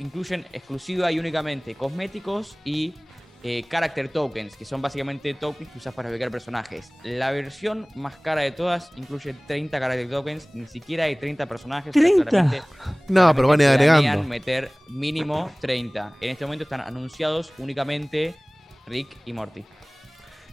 incluyen exclusiva y únicamente cosméticos y eh, character tokens, que son básicamente tokens que usas para ubicar personajes. La versión más cara de todas incluye 30 character tokens, ni siquiera hay 30 personajes. o sea, ¿30? claramente- No, pero van a ir agregando. meter mínimo 30. En este momento están anunciados únicamente Rick y Morty.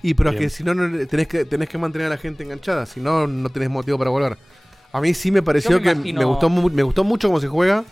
Y pero es que si no, no- tenés que, tenés que mantener a la gente enganchada. Si no, no tenés motivo para volver. A mí sí me pareció me que imagino- me, gustó, me gustó mucho cómo se juega.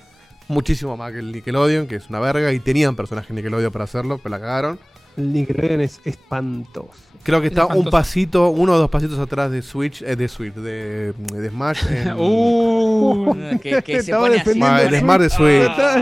Muchísimo más que el Nickelodeon, que es una verga. Y tenían personajes Nickelodeon para hacerlo, pero la cagaron. El Nickelodeon es espantoso. Creo que Es está un pasito, uno o dos pasitos atrás de Switch, eh, de Switch, de, de Smash. en- Uh, que, que se Estaba pone así. defendiendo con el Smart de Switch. Ah.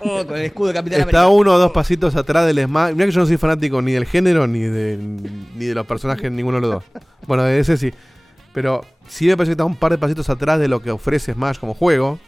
Oh, con el escudo de Capitán Está América. uno o dos pasitos atrás del Smash. Mira que yo no soy fanático ni del género ni de, ni de los personajes, ninguno de los dos. Bueno, de ese sí. Pero sí me parece que está un par de pasitos atrás de lo que ofrece Smash como juego.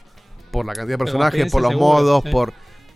Por la cantidad de personajes, por los seguro, modos, sí. por.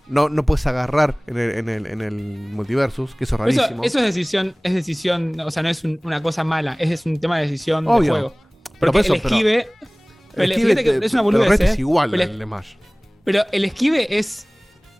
No, no puedes agarrar en el, en el, en el multiversus, que eso es rarísimo. eso es decisión, es decisión, o sea, no es un- una cosa mala, es, es un tema de decisión Obvio. de juego. Pero Porque por eso, el pero- esquive, pero el esquive te- es una pero el boludez, resto ¿eh? es igual Pero al de Smash. Pero el esquive es,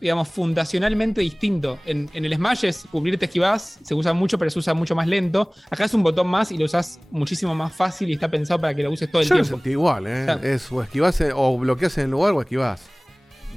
digamos, fundacionalmente distinto. En, en el Smash es cubrirte esquivás, se usa mucho, pero se usa mucho más lento. Acá es un botón más y lo usas muchísimo más fácil y está pensado para que lo uses todo el Yo lo tiempo. sentí igual, ¿eh? O sea, es o esquivás o bloqueas en el lugar o esquivás.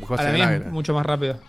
Para mí es mucho más rápido.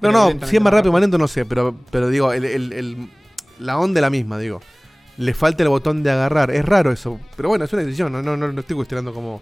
No, no, lentamente si es más rápido o más lento no sé, pero, pero digo, el, el- el- la onda es la misma, digo. Le falta el botón de agarrar. Es raro eso, pero bueno, es una decisión, no, no, no, no estoy cuestionando como,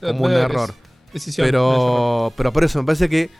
como un error. decisión, Pero, pero por eso me parece que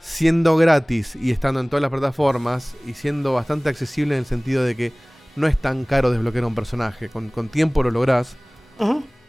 siendo gratis y estando en todas las plataformas y siendo bastante accesible en el sentido de que no es tan caro desbloquear a un personaje, con, con tiempo lo lográs.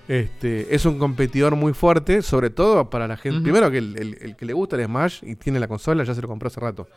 Este, es un competidor muy fuerte, sobre todo para la gente. Primero que el, el- el que le gusta el Smash y tiene la consola ya se lo compró hace rato.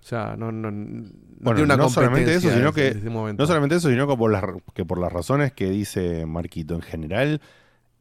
O sea, no, no, no Bueno, tiene una no solamente eso, sino desde- que, ese momento. no solamente eso, sino que por, las, que por las razones que dice Marquito en general,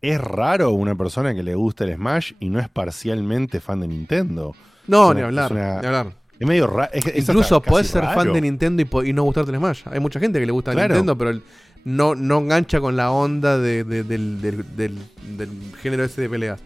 es raro una persona que le gusta el Smash y no es parcialmente fan de Nintendo. No, ni hablar, una- ni hablar. Es medio raro. Incluso podés ser fan de Nintendo y, no gustarte el Smash. Hay mucha gente que le gusta Claro. Nintendo, pero el- no, no engancha con la onda de- de- del, del- del- del género ese de peleas.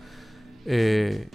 Eh,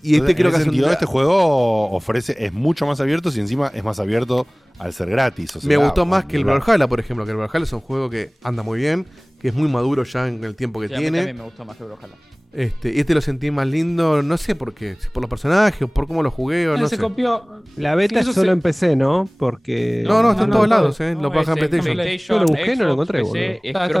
y este Entonces, creo en que ese un- sentido, este juego ofrece, es mucho más abierto y encima es más abierto al ser gratis. o sea, me gustó más que el Brawlhalla. Por ejemplo, que el Brawlhalla es un juego que anda muy bien, que es muy maduro ya en el tiempo que Sí, a mí tiene. también me gustó más que Brawlhalla. Este, y este lo sentí más lindo, no sé por qué, si por los personajes o por cómo lo jugué o no se sé. copió. La beta solo se- en PC, ¿no? Porque. No, no, está en todos lados, eh. no, lo bajan en PlayStation. PlayStation, Yo lo busqué y no lo Xbox, encontré, PC, Está, está,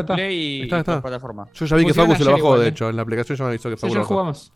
está. y, Está, plataforma. Yo ya vi que Facu se lo bajó, igual, de eh. hecho, en la aplicación ya me avisó que Sí, Facu ayer lo bajó. jugamos.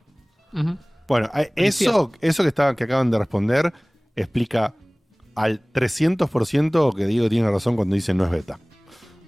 Bueno, a- eso, eso que, está, que acaban de responder explica al 300% que Diego tiene razón cuando dice no es beta.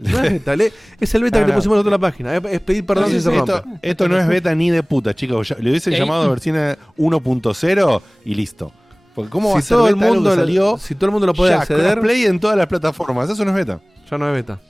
No es beta, le- es el beta que te no. pusimos en otra página. Es, es pedir perdón si se rompe. esto, esto no es beta ni de puta, chicos. Ya- Le hubiesen Y ahí- llamado versión 1.0 y listo. Porque ¿cómo Si va a ser todo el beta algo mundo que salió si todo el mundo lo puede ya, acceder- Play en todas las plataformas. Eso no es beta. Ya no es beta.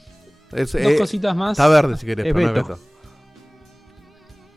Es, Dos eh, cositas más. Está verde si querés, Es pero no es beta.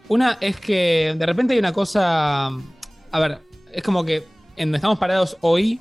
Una es que de repente hay una cosa. A ver, es como que en donde estamos parados hoy,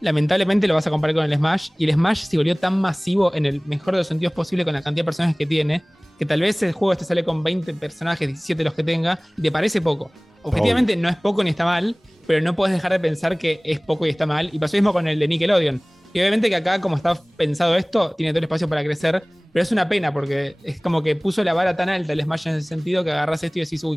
lamentablemente lo vas a comparar con el Smash. Y el Smash se volvió tan masivo en el mejor de los sentidos posible con la cantidad de personajes que tiene, que tal vez el juego este sale con 20 personajes, 17 los que tenga, y te parece poco. Objetivamente no es poco ni está mal, pero no puedes dejar de pensar que es poco y está mal. Y pasó mismo con el de Nickelodeon. Y obviamente que acá, como está pensado esto, tiene todo el espacio para crecer, pero es una pena porque es como que puso la vara tan alta el Smash en ese sentido que agarras esto y decís, uy,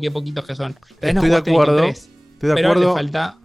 qué poquitos que son. Tal vez no Estoy de jugaste ni con acuerdo. Estoy de pero acuerdo. le falta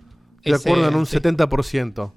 Estoy de acuerdo en un sí. 70%.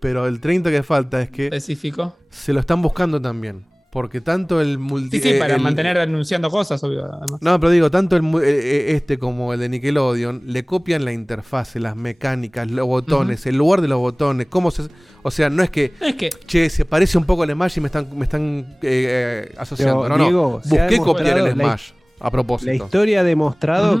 Pero el 30% que falta es que. Específico. Se lo están buscando también. Porque tanto el multi. Sí, sí, eh, para el- mantener anunciando cosas, obvio. Además. No, pero digo, tanto el, eh, eh, este como el de Nickelodeon le copian la interfase, las mecánicas, los botones, el lugar de los botones, cómo se. O sea, no es que. Es que. Che, se parece un poco al Smash y me están, me están eh, asociando. Pero, no, Diego, no. Busqué copiar el la- Smash. A propósito. La historia ha demostrado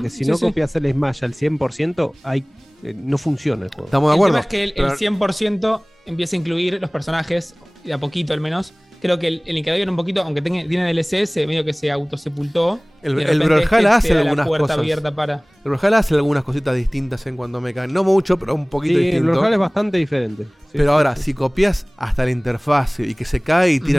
que si sí, no sí. copias el Smash al 100%, hay, eh, no funciona el juego. Estamos de el acuerdo. tema es que el, el pero- 100% empieza a incluir los personajes de a poquito al menos. Creo que el, el un poquito, aunque tenga, tiene DLCs, medio que se autosepultó. El, el Brawlhalla este hace algunas cosas. abierta para. El Brawlhalla hace algunas cositas distintas en cuanto a mecánica. No mucho, pero un poquito Sí, el distinto. Brawlhalla es bastante diferente. Sí, pero sí, ahora, sí. si copias hasta la interfaz y que se cae y tira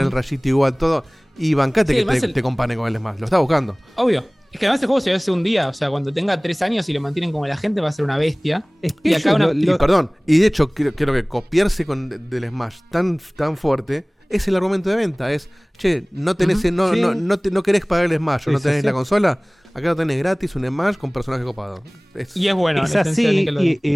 el rayito igual todo, y bancate Sí, que te, el- te compare con el Smash. Lo está buscando. Obvio. Es que además el juego se hace un día, o sea, cuando tenga tres años y lo mantienen como la gente va a ser una bestia. y acá una, Y perdón, y de hecho creo, creo que copiarse con de- del Smash tan, tan fuerte es el argumento de venta. Es, che, no tenés, Ujú, no, sí. no, no, te- no querés pagar el Smash o no tenés así. la consola, acá lo tenés gratis, un Smash con personaje copado. Es- Y es bueno. es la esencia de así, y,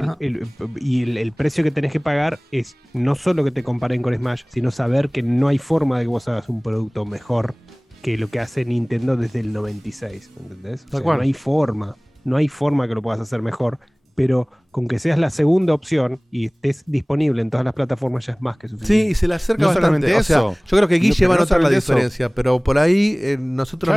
el, el- y el- el precio que tenés que pagar es no solo que te comparen con Smash, sino saber que no hay forma de que vos hagas un producto mejor que lo que hace Nintendo desde el 96. ¿Entendés? O sea, no hay forma, no hay forma que lo puedas hacer mejor, pero con que seas la segunda opción y estés disponible en todas las plataformas ya es más que Sí, suficiente. y se le acerca No bastante. solamente O sea, eso. yo creo que No, Guille pero va a no notar la eso. diferencia, pero por ahí eh, nosotros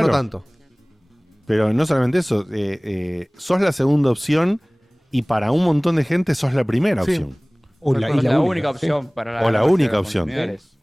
no tanto. Pero no solamente eso, eh, eh, sos la segunda opción y para un montón de gente sos la primera Sí. opción. O la, y la la única, única sí. opción para la o la única opción.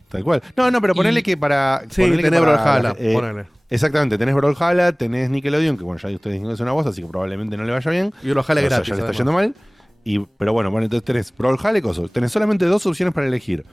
Tal cual. No, no, pero ponele Y- que para. Sí, ponele que tenés para, Brawlhalla, eh, ponele. Exactamente, tenés Brawlhalla, tenés Nickelodeon, que bueno, ya ustedes dijeron que es una voz, así que probablemente no le vaya bien. Y Brawlhalla sea, gratis, Ya le está yendo mal. Y, pero bueno, bueno, entonces tenés Brawlhalla y cosas. Tenés solamente dos opciones para elegir.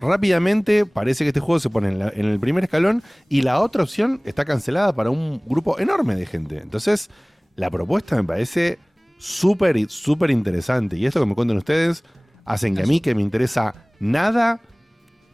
Rápidamente parece que este juego se pone en, la- en el primer escalón y la otra opción está cancelada para un grupo enorme de gente. Entonces, la propuesta me parece súper, súper interesante. Y esto que me cuentan ustedes hacen que a mí, que me interesa nada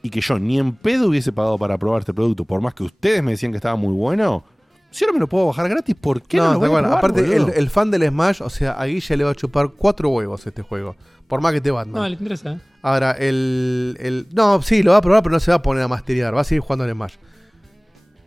y que yo ni en pedo hubiese pagado para probar este producto, por más que ustedes me decían que estaba muy bueno, si ahora me lo puedo bajar gratis, ¿por qué no, No, lo voy a probar, Aparte, el, el fan del Smash, o sea, a Guille le va a chupar cuatro huevos este juego. Por más que te Batman. No, le interesa. ¿eh? Ahora, el, el- No, sí, lo va a probar, pero no se va a poner a masterear. Va a seguir jugando al Smash.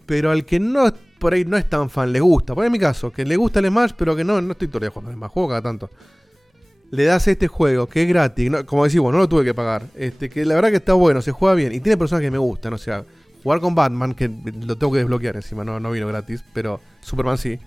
Pero al que no por ahí no es tan fan, le gusta. Por en mi caso, que le gusta el Smash, pero que no, no estoy todavía jugando al Smash. Juego cada tanto. Le das este juego, que es gratis. no- como decís, vos, no lo tuve que pagar. Este, que la verdad que está bueno, se juega bien. Y tiene personas que me gustan. O sea, jugar con Batman, que lo tengo que desbloquear encima, no, no vino gratis. Pero Superman sí.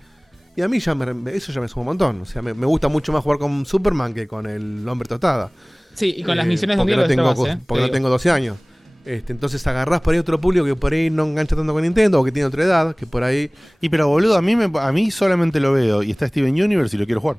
Y a mí ya me- eso ya me suma un montón. O sea, me, me gusta mucho más jugar con Superman que con el hombre tostada. Sí, y con las Eh, misiones de un día no tengo, ¿eh? porque Te no tengo 12 años. Este, entonces agarrás por ahí otro público que por ahí no engancha tanto con Nintendo o que tiene otra edad, que por ahí. Y pero boludo, a mí, me- a mí solamente lo veo y está Steven Universe y lo quiero jugar.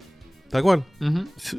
Tal cual.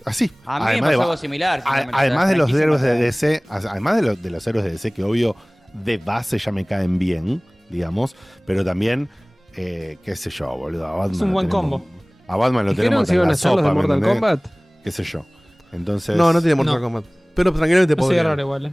Así. A mí me Además pasó de- algo similar. a- además de los héroes de me- DC, además de los, de los héroes de DC que obvio de base ya me caen bien, digamos, pero también, eh, qué sé yo, boludo. A Batman Es un buen tenemos- combo. A Batman lo ¿Dijeron tenemos si iban en a los de ¿me Mortal? Kombat? Qué sé yo. Entonces. No, no tiene Mortal No. Kombat. Pero tranquilamente No podría. igual. ¿eh?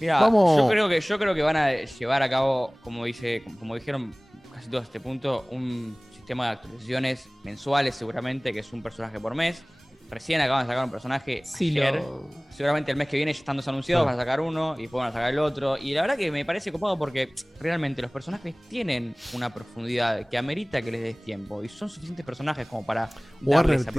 Mira, Vamos- yo creo que yo creo que van a llevar a cabo, como dice, como dijeron casi todos a este punto, un sistema de actualizaciones mensuales seguramente, que es un personaje por mes. Recién acaban de sacar un personaje Sí, ayer. lo- Seguramente el mes que viene ya están dos anunciados, van a sacar uno y después van a sacar el otro. Y la verdad que me parece copado porque realmente los personajes tienen una profundidad que amerita que les des tiempo. Y son suficientes personajes como para Warner, esa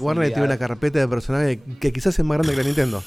Warner tiene una carpeta de personajes que quizás es más grande que la Nintendo.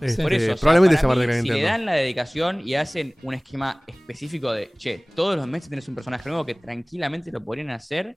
Este, Por eso, o sea, probablemente sea mí, Si le dan la dedicación y hacen un esquema específico de, che, todos los meses tenés un personaje nuevo que tranquilamente lo podrían hacer,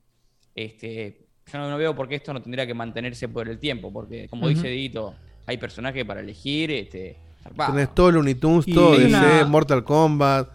este, yo no, no veo por qué esto no tendría que mantenerse por el tiempo, porque como dice Dito, hay personajes para elegir, este, zarpado. Tenés todo Looney Tunes, Y todo DC, una- Mortal Kombat.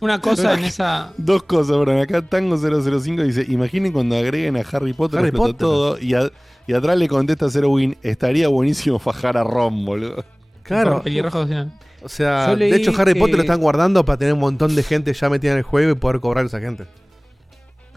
Una cosa en esa. Dos cosas, bro. Acá Tango005 dice: Imaginen cuando agreguen a Harry Potter, Harry Potter. todo. Y, a- y atrás le contesta Zero Win: Estaría buenísimo fajar a Ron, boludo. Claro. Pelirrojo opcional. O sea, Yo leí de hecho Harry que- Potter lo están guardando para tener un montón de gente ya metida en el juego y poder cobrar a esa gente.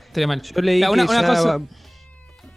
Estaría mal. Yo leí Ya, una- que una ya cosa- va-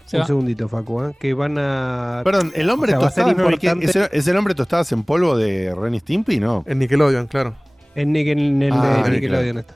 Se Un va. segundito, Facu, ¿eh? que van a... Perdón, el hombre o sea, va a ser tostadas, no, ¿qué- importante- ¿es, el, es el hombre tostadas en polvo de Ren y Stimpy? No. En Nickelodeon, claro. En, Nick- en el Ah, de en Nickelodeon está.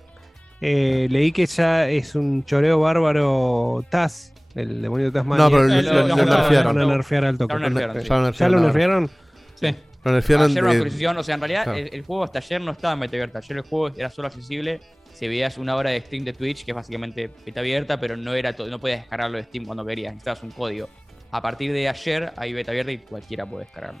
Eh, leí que ya es un choreo bárbaro Taz, el demonio de Tasmania. No, pero lo- lo- lo- lo nerfearon. Van a nerfear al toque. Ya lo nerfearon. Ya lo ¿Ya nerfearon lo ahora. nerfearon? Sí. Lo nerfearon Ayer una actualización, o sea, en realidad Claro. el, el juego hasta ayer no estaba en beta abierta. Ayer el juego era solo accesible si veías una hora de stream de Twitch, que es básicamente beta abierta, pero no era todo, no podías descargarlo de Steam cuando querías, necesitabas un código. A partir de ayer hay beta abierta y cualquiera puede descargarlo.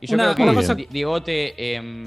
Y yo Una- creo que, cosa- em,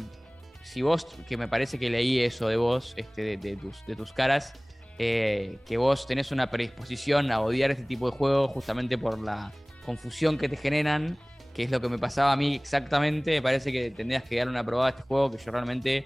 si vos, que me parece que leí eso de vos, este, de, de tus, de tus caras, eh, que vos tenés una predisposición a odiar este tipo de juegos justamente por la confusión que te generan, que es lo que me pasaba a mí exactamente, me parece que tendrías que darle una probada a este juego, que yo realmente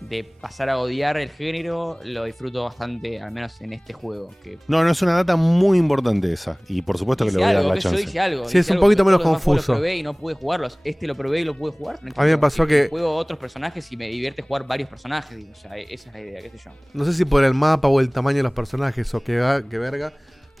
de pasar a odiar el género lo disfruto bastante, al menos en este juego. Que No, no es una data muy importante esa. Y por supuesto que le voy a dar la que yo chance. dije algo. Sí, es un poquito menos confuso. Lo probé y no pude jugarlos. Este lo probé y lo pude jugar. A mí me pasó que- Juego otros personajes y me divierte jugar varios personajes. o sea, esa es la idea, qué sé yo. No sé si por el mapa o el tamaño de los personajes o qué, qué verga.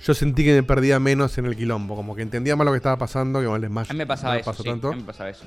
Yo sentí que me perdía menos en el quilombo. Como que entendía más lo que estaba pasando que con el Smash. A mí me pasaba no eso, sí, tanto. a mí me pasaba eso.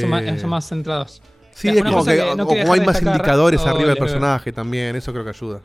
Son, más, Eh, son más centrados. Sí, O sea, es como que, que no o- quería como hay más indicadores Oh, arriba del personaje también. Eso creo que ayuda.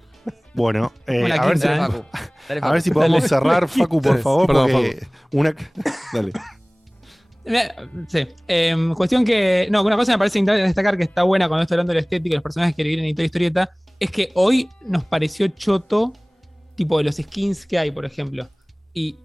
Bueno, eh, la a, ver si, ¿eh? Facu, dale, a ver Facu. si podemos Dale. cerrar, Facu, por favor, perdón, porque una... Dale. Eh, Sí. Em, cuestión que. No, una cosa que me parece interesante destacar que está buena cuando estoy hablando de la estética y los personajes que vienen en toda historieta. Es que hoy nos pareció choto, tipo de los skins que hay, por ejemplo. Y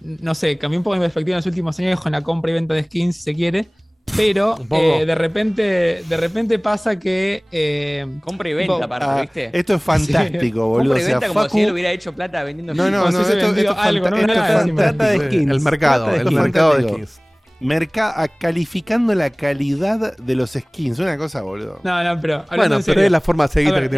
no sé, cambió un poco mi perspectiva en los últimos años con la compra y venta de skins, si se quiere. Pero eh, de repente de repente pasa que. eh, Compra y venta, tipo, aparte, Ah, ¿viste? esto es fantástico, boludo. Compra y O sea, venta como Facu- si él hubiera hecho plata vendiendo No, no, no, hubiese esto, vendido esto es algo, fanta- no, esto es de skins. El mercado, el mercado de skins. Merca a- calificando la calidad de los skins. Una cosa, boludo. No, no, pero. Bueno, en pero es la forma seguida que tiene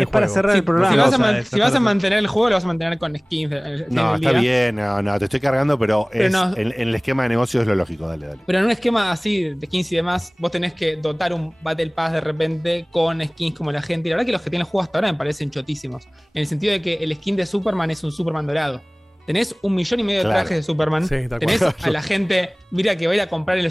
es el para juego. cerrar el programa. Si vas, a, man- si vas mantener el juego, lo vas a mantener con skins. en No, el está día. bien, no, no, te estoy cargando, pero, Pero es, no. en, en el esquema de negocio es lo lógico, dale, dale. Pero en un esquema así de skins y demás, vos tenés que dotar un Battle Pass de repente con skins como la gente. Y la verdad que los que tienen el juego hasta ahora me parecen chotísimos. En el sentido de que el skin de Superman es un Superman dorado. Tenés un millón y medio de Claro. trajes de Superman. Sí, Tenés a la gente, mira que va a ir a comprar el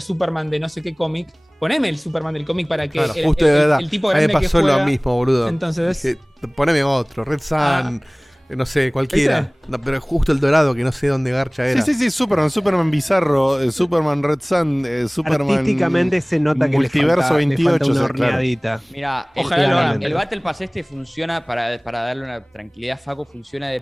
Superman de no sé qué cómic. Poneme el Superman del cómic para que Claro, el, justo el- de verdad. el tipo a mí que pasó juega- lo mismo, boludo. Entonces- Dije, poneme otro, Red Sun, Ah. eh, no sé, cualquiera. No, pero justo el dorado, que no sé dónde garcha era. Sí, sí, sí, Superman, Superman Bizarro, eh, Superman Red Sun, eh, Superman. Artísticamente se nota que le Multiverso falta, le 28, falta una o sea, claro. horneadita. Mira, Ojalá el- Battle Pass este funciona para, para darle una tranquilidad a Facu, funciona de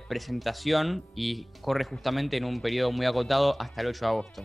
presentación y corre justamente en un periodo muy acotado hasta el 8 de agosto.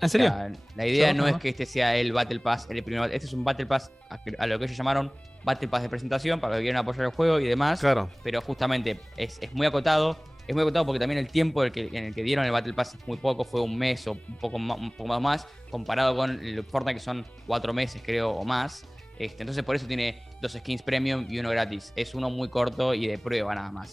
¿En serio? O sea, la idea no es que este sea el Battle Pass, el primer, este es un Battle Pass a, a lo que ellos llamaron Battle Pass de presentación, para los que quieren apoyar el juego y demás. Claro. Pero justamente es, es muy acotado. Es muy acotado porque también el tiempo en el, que, en el que dieron el Battle Pass es muy poco, fue un mes o un poco más, un poco más, comparado con el Fortnite que son cuatro meses creo o más. Este, entonces por eso tiene dos skins premium y uno gratis. Es uno muy corto y de prueba nada más.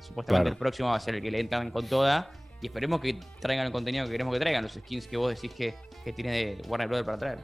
Supuestamente Claro. el próximo va a ser el que le entran con toda. Y esperemos que traigan el contenido que queremos que traigan, los skins que vos decís que, que tiene de Warner Brothers para traer.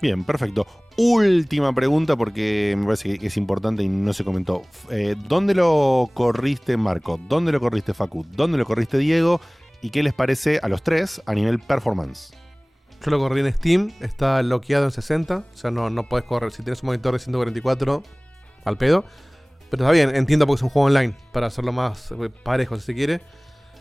Bien, perfecto. Última pregunta porque me parece que- que es importante y no se comentó. Eh, ¿Dónde lo corriste, Marco? ¿Dónde lo corriste, Facu? ¿Dónde lo corriste, Diego? ¿Y qué les parece a los tres a nivel performance? Yo lo corrí en Steam, está bloqueado en 60, o sea, no, no puedes correr. Si tienes un monitor de 144, al pedo. Pero está bien, entiendo porque es un juego online, para hacerlo más eh, parejo si se quiere.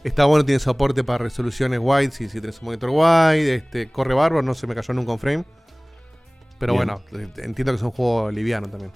Está bueno, tiene soporte para resoluciones wide, si, si tienes un monitor wide, este, corre bárbaro, no se me cayó nunca un frame. Pero Bien. bueno, entiendo que es un juego liviano también.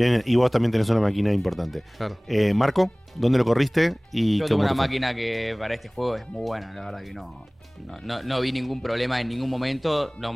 Bien, y vos también tenés una máquina importante. Claro. Eh, Marco, ¿dónde lo corriste? Y Yo tengo una máquina que para este juego es muy buena, la verdad que no, no, no- no vi ningún problema en ningún momento. Los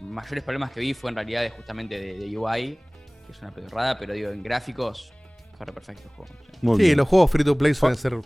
mayores problemas que vi fue en realidad de, justamente de, de UI, que es una pedorrada, pero digo, en gráficos, corre perfecto el juego. Muy sí, bien. los juegos free to play suelen ser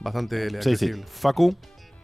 bastante Sí, accesibles. sí. Facu.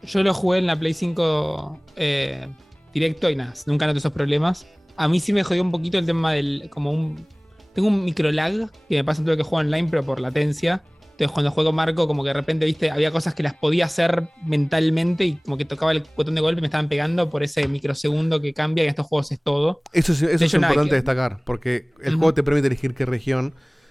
Yo lo jugué en la Play 5 eh, directo y nada, nunca noté esos problemas. A mí sí me jodió un poquito el tema del. como un. Tengo un micro lag que me pasa en todo lo que juego online, pero por latencia. Entonces cuando juego Marco, como que de repente, viste, había cosas que las podía hacer mentalmente y como que tocaba el botón de golpe y me estaban pegando por ese microsegundo que cambia y en estos juegos es todo. Eso es, eso importante que- destacar, porque el juego te permite elegir qué región.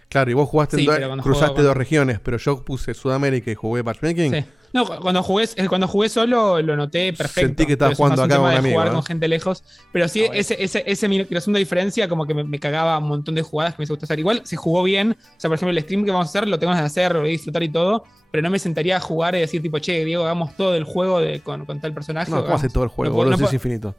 Claro, y vos jugaste, en Sí, cuando cruzaste juego- dos regiones, pero yo puse Sudamérica y jugué Matchmaking. Sí. No, cu- cuando jugué, eh, cuando jugué solo lo noté perfecto. Sentí que estabas pero es más jugando un acá tema con de un amigo, jugar ¿eh? con gente lejos. Pero sí, ese, ese, ese microsegundo de diferencia como que me, me cagaba un montón de jugadas que me gusta hacer. Igual se jugó bien. O sea, por ejemplo, el stream que vamos a hacer lo tengo que hacer, lo voy a disfrutar y todo. Pero no me sentaría a jugar y decir, tipo, che, Diego, hagamos todo el juego de, con, con tal personaje. No, ¿cómo hace hagamos- todo el juego? no boludo? no es infinito.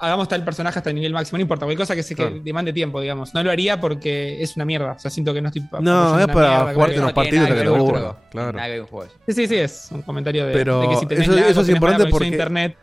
Hagamos tal personaje hasta el nivel máximo, no importa, cualquier cosa que se que Claro. demande tiempo, digamos. No lo haría porque es una mierda. O sea, siento que no estoy. No, es para mierda, jugarte unos partidos aburra. juego. Claro. Juego. Sí, sí, sí, es un comentario de, Pero de que si tenés eso, eso es importante porque internet.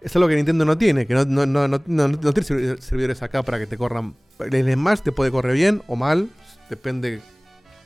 es algo que Nintendo no tiene, que no, no, no, no, no- no tiene servi- servidores acá para que te corran. El Smash te puede correr bien o mal, depende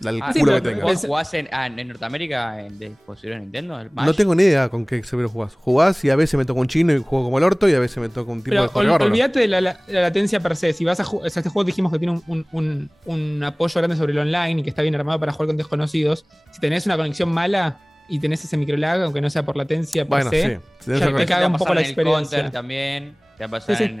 del Ah, culo sí, que tengas. ¿vos ¿Jugás en, ah, en Norteamérica en dispositivos Nintendo? ¿El No tengo ni idea con qué servidor jugás. Jugás y a veces me toca un chino y juego como el orto y a veces me toca un tipo Pero de corre ol- olvídate de la, la- la latencia per se. Si vas a jugar, o sea, este juego dijimos que tiene un, un- un- un apoyo grande sobre el online y que está bien armado para jugar con desconocidos. Si tenés una conexión mala y tenés ese microlag, aunque no sea por latencia per Bueno, se, sí. Ya te caga un poco la en el Counter experiencia. también. Te va a pasar Sí, sí. en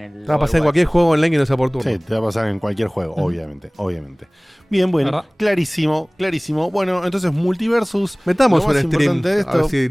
el. Te va a pasar en cualquier juego online que no sea por turno. Sí, te va a pasar en cualquier juego, obviamente, obviamente. Bien, bueno, ¿Verdad? clarísimo, clarísimo. Bueno, entonces Multiversus. Metamos lo un stream. A ver esto- si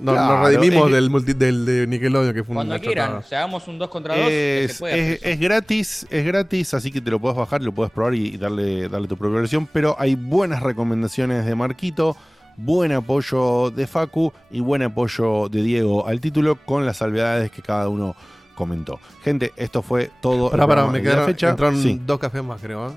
nos, Claro, nos redimimos es del, multi- del de Nickelodeon que fue Cuando quieran, o sea, hagamos un 2 contra 2. que se Es, puede es- hacer es gratis, es gratis, así que te lo puedes bajar, lo puedes probar y, y darle, darle tu propia versión. Pero hay buenas recomendaciones de Marquito, buen apoyo de Facu y buen apoyo de Diego al título con las salvedades que cada uno comentó. Gente, esto fue todo. pará, programa me quedaron fecha. entraron Sí. dos cafés más, creo. ¿eh?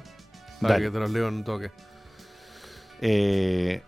Para Dale. que te los leo en un toque. Eh,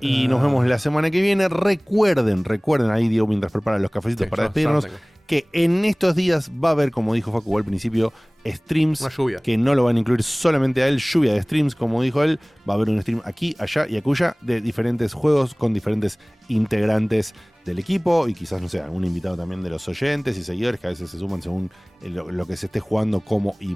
y Ah. nos vemos la semana que viene. Recuerden, recuerden ahí, Diego, mientras prepara los cafecitos Sí, para despedirnos, que en estos días va a haber, como dijo Facu al principio, streams Una lluvia. que no lo van a incluir solamente a él, lluvia de streams, como dijo él. Va a haber un stream aquí, allá y acuya de diferentes juegos con diferentes integrantes del equipo y quizás, no sé, algún invitado también de los oyentes y seguidores que a veces se suman según lo, lo que se esté jugando, cómo y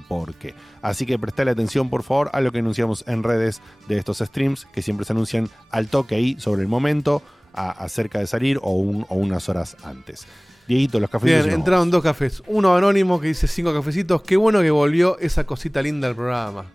por qué. Así que prestale atención, por favor, a lo que anunciamos en redes de estos streams, que siempre se anuncian al toque ahí sobre el momento, a- acerca de salir o, un- o unas horas antes. Dieguito, los cafés. Bien, entraron dos cafés. Uno anónimo que dice cinco cafecitos. Qué bueno que volvió esa cosita linda del programa.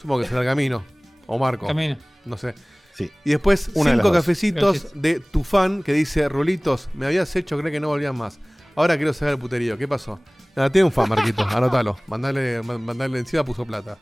Supongo que será el camino. O Marco. Camino. No sé. Sí. Y después Una de cinco cafecitos Gracias. de tu fan que dice, Rulitos, me habías hecho creer que no volvían más. Ahora quiero saber el puterío. ¿Qué pasó? Nada, tiene un fan, Marquito. Anótalo. Mandale, man- mandale encima puso plata.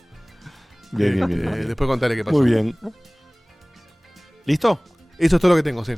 Bien, bien, Eh, bien, eh, bien. Después contaré qué pasó. Muy bien. ¿Listo? Eso es todo lo que tengo, sí.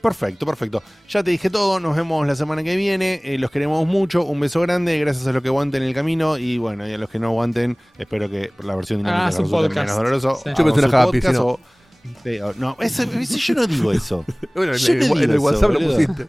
Perfecto, perfecto. Ya te dije todo, nos vemos la semana que viene. eh, los queremos mucho, un beso grande, gracias a los que aguanten el camino y bueno, y a los que no aguanten, espero que la versión dinámica Ah, resulte podcast. menos doloroso. Sí. Yo pensé Happy, podcast si no. o- Sí, o- no, ese- ese- yo no digo eso. Bueno, en Yo el- no en digo el eso, WhatsApp lo boludo. pusiste.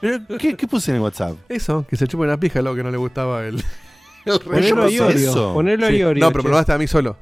Pero, ¿Qué, qué puse en el WhatsApp? Eso, que se chupe una pija, lo que no le gustaba el. el Ponelo a Iorio. eso? Ponelo a Sí. No, pero lo daste a mí solo.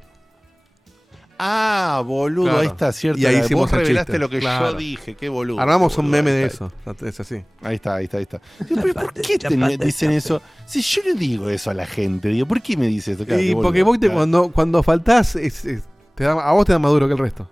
Ah, boludo, Claro. ahí está, cierto. Y ahí hicimos Vos el revelaste chiste. lo que Claro. yo dije, qué boludo. Armamos un meme de eso. Es así. Ahí está, ahí está, ahí está. Digo, pero ¿Por qué te- dicen eso? Si yo no digo eso a la gente, digo, ¿por qué me dices esto? Claro, y porque boludo. vos te- Claro. cuando, cuando faltás, es- es- te da- a vos te da más duro que el resto.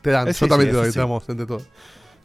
Te dan, Eh, yo sí, también sí, te doy, estamos entre todos.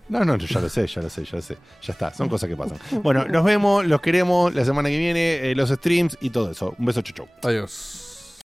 No, no, ya lo sé, ya lo sé, ya lo sé. Ya está, son cosas que pasan. Bueno, nos vemos, los queremos la semana que viene, eh, los streams y todo eso. Un beso, chau, chau. Adiós.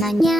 Se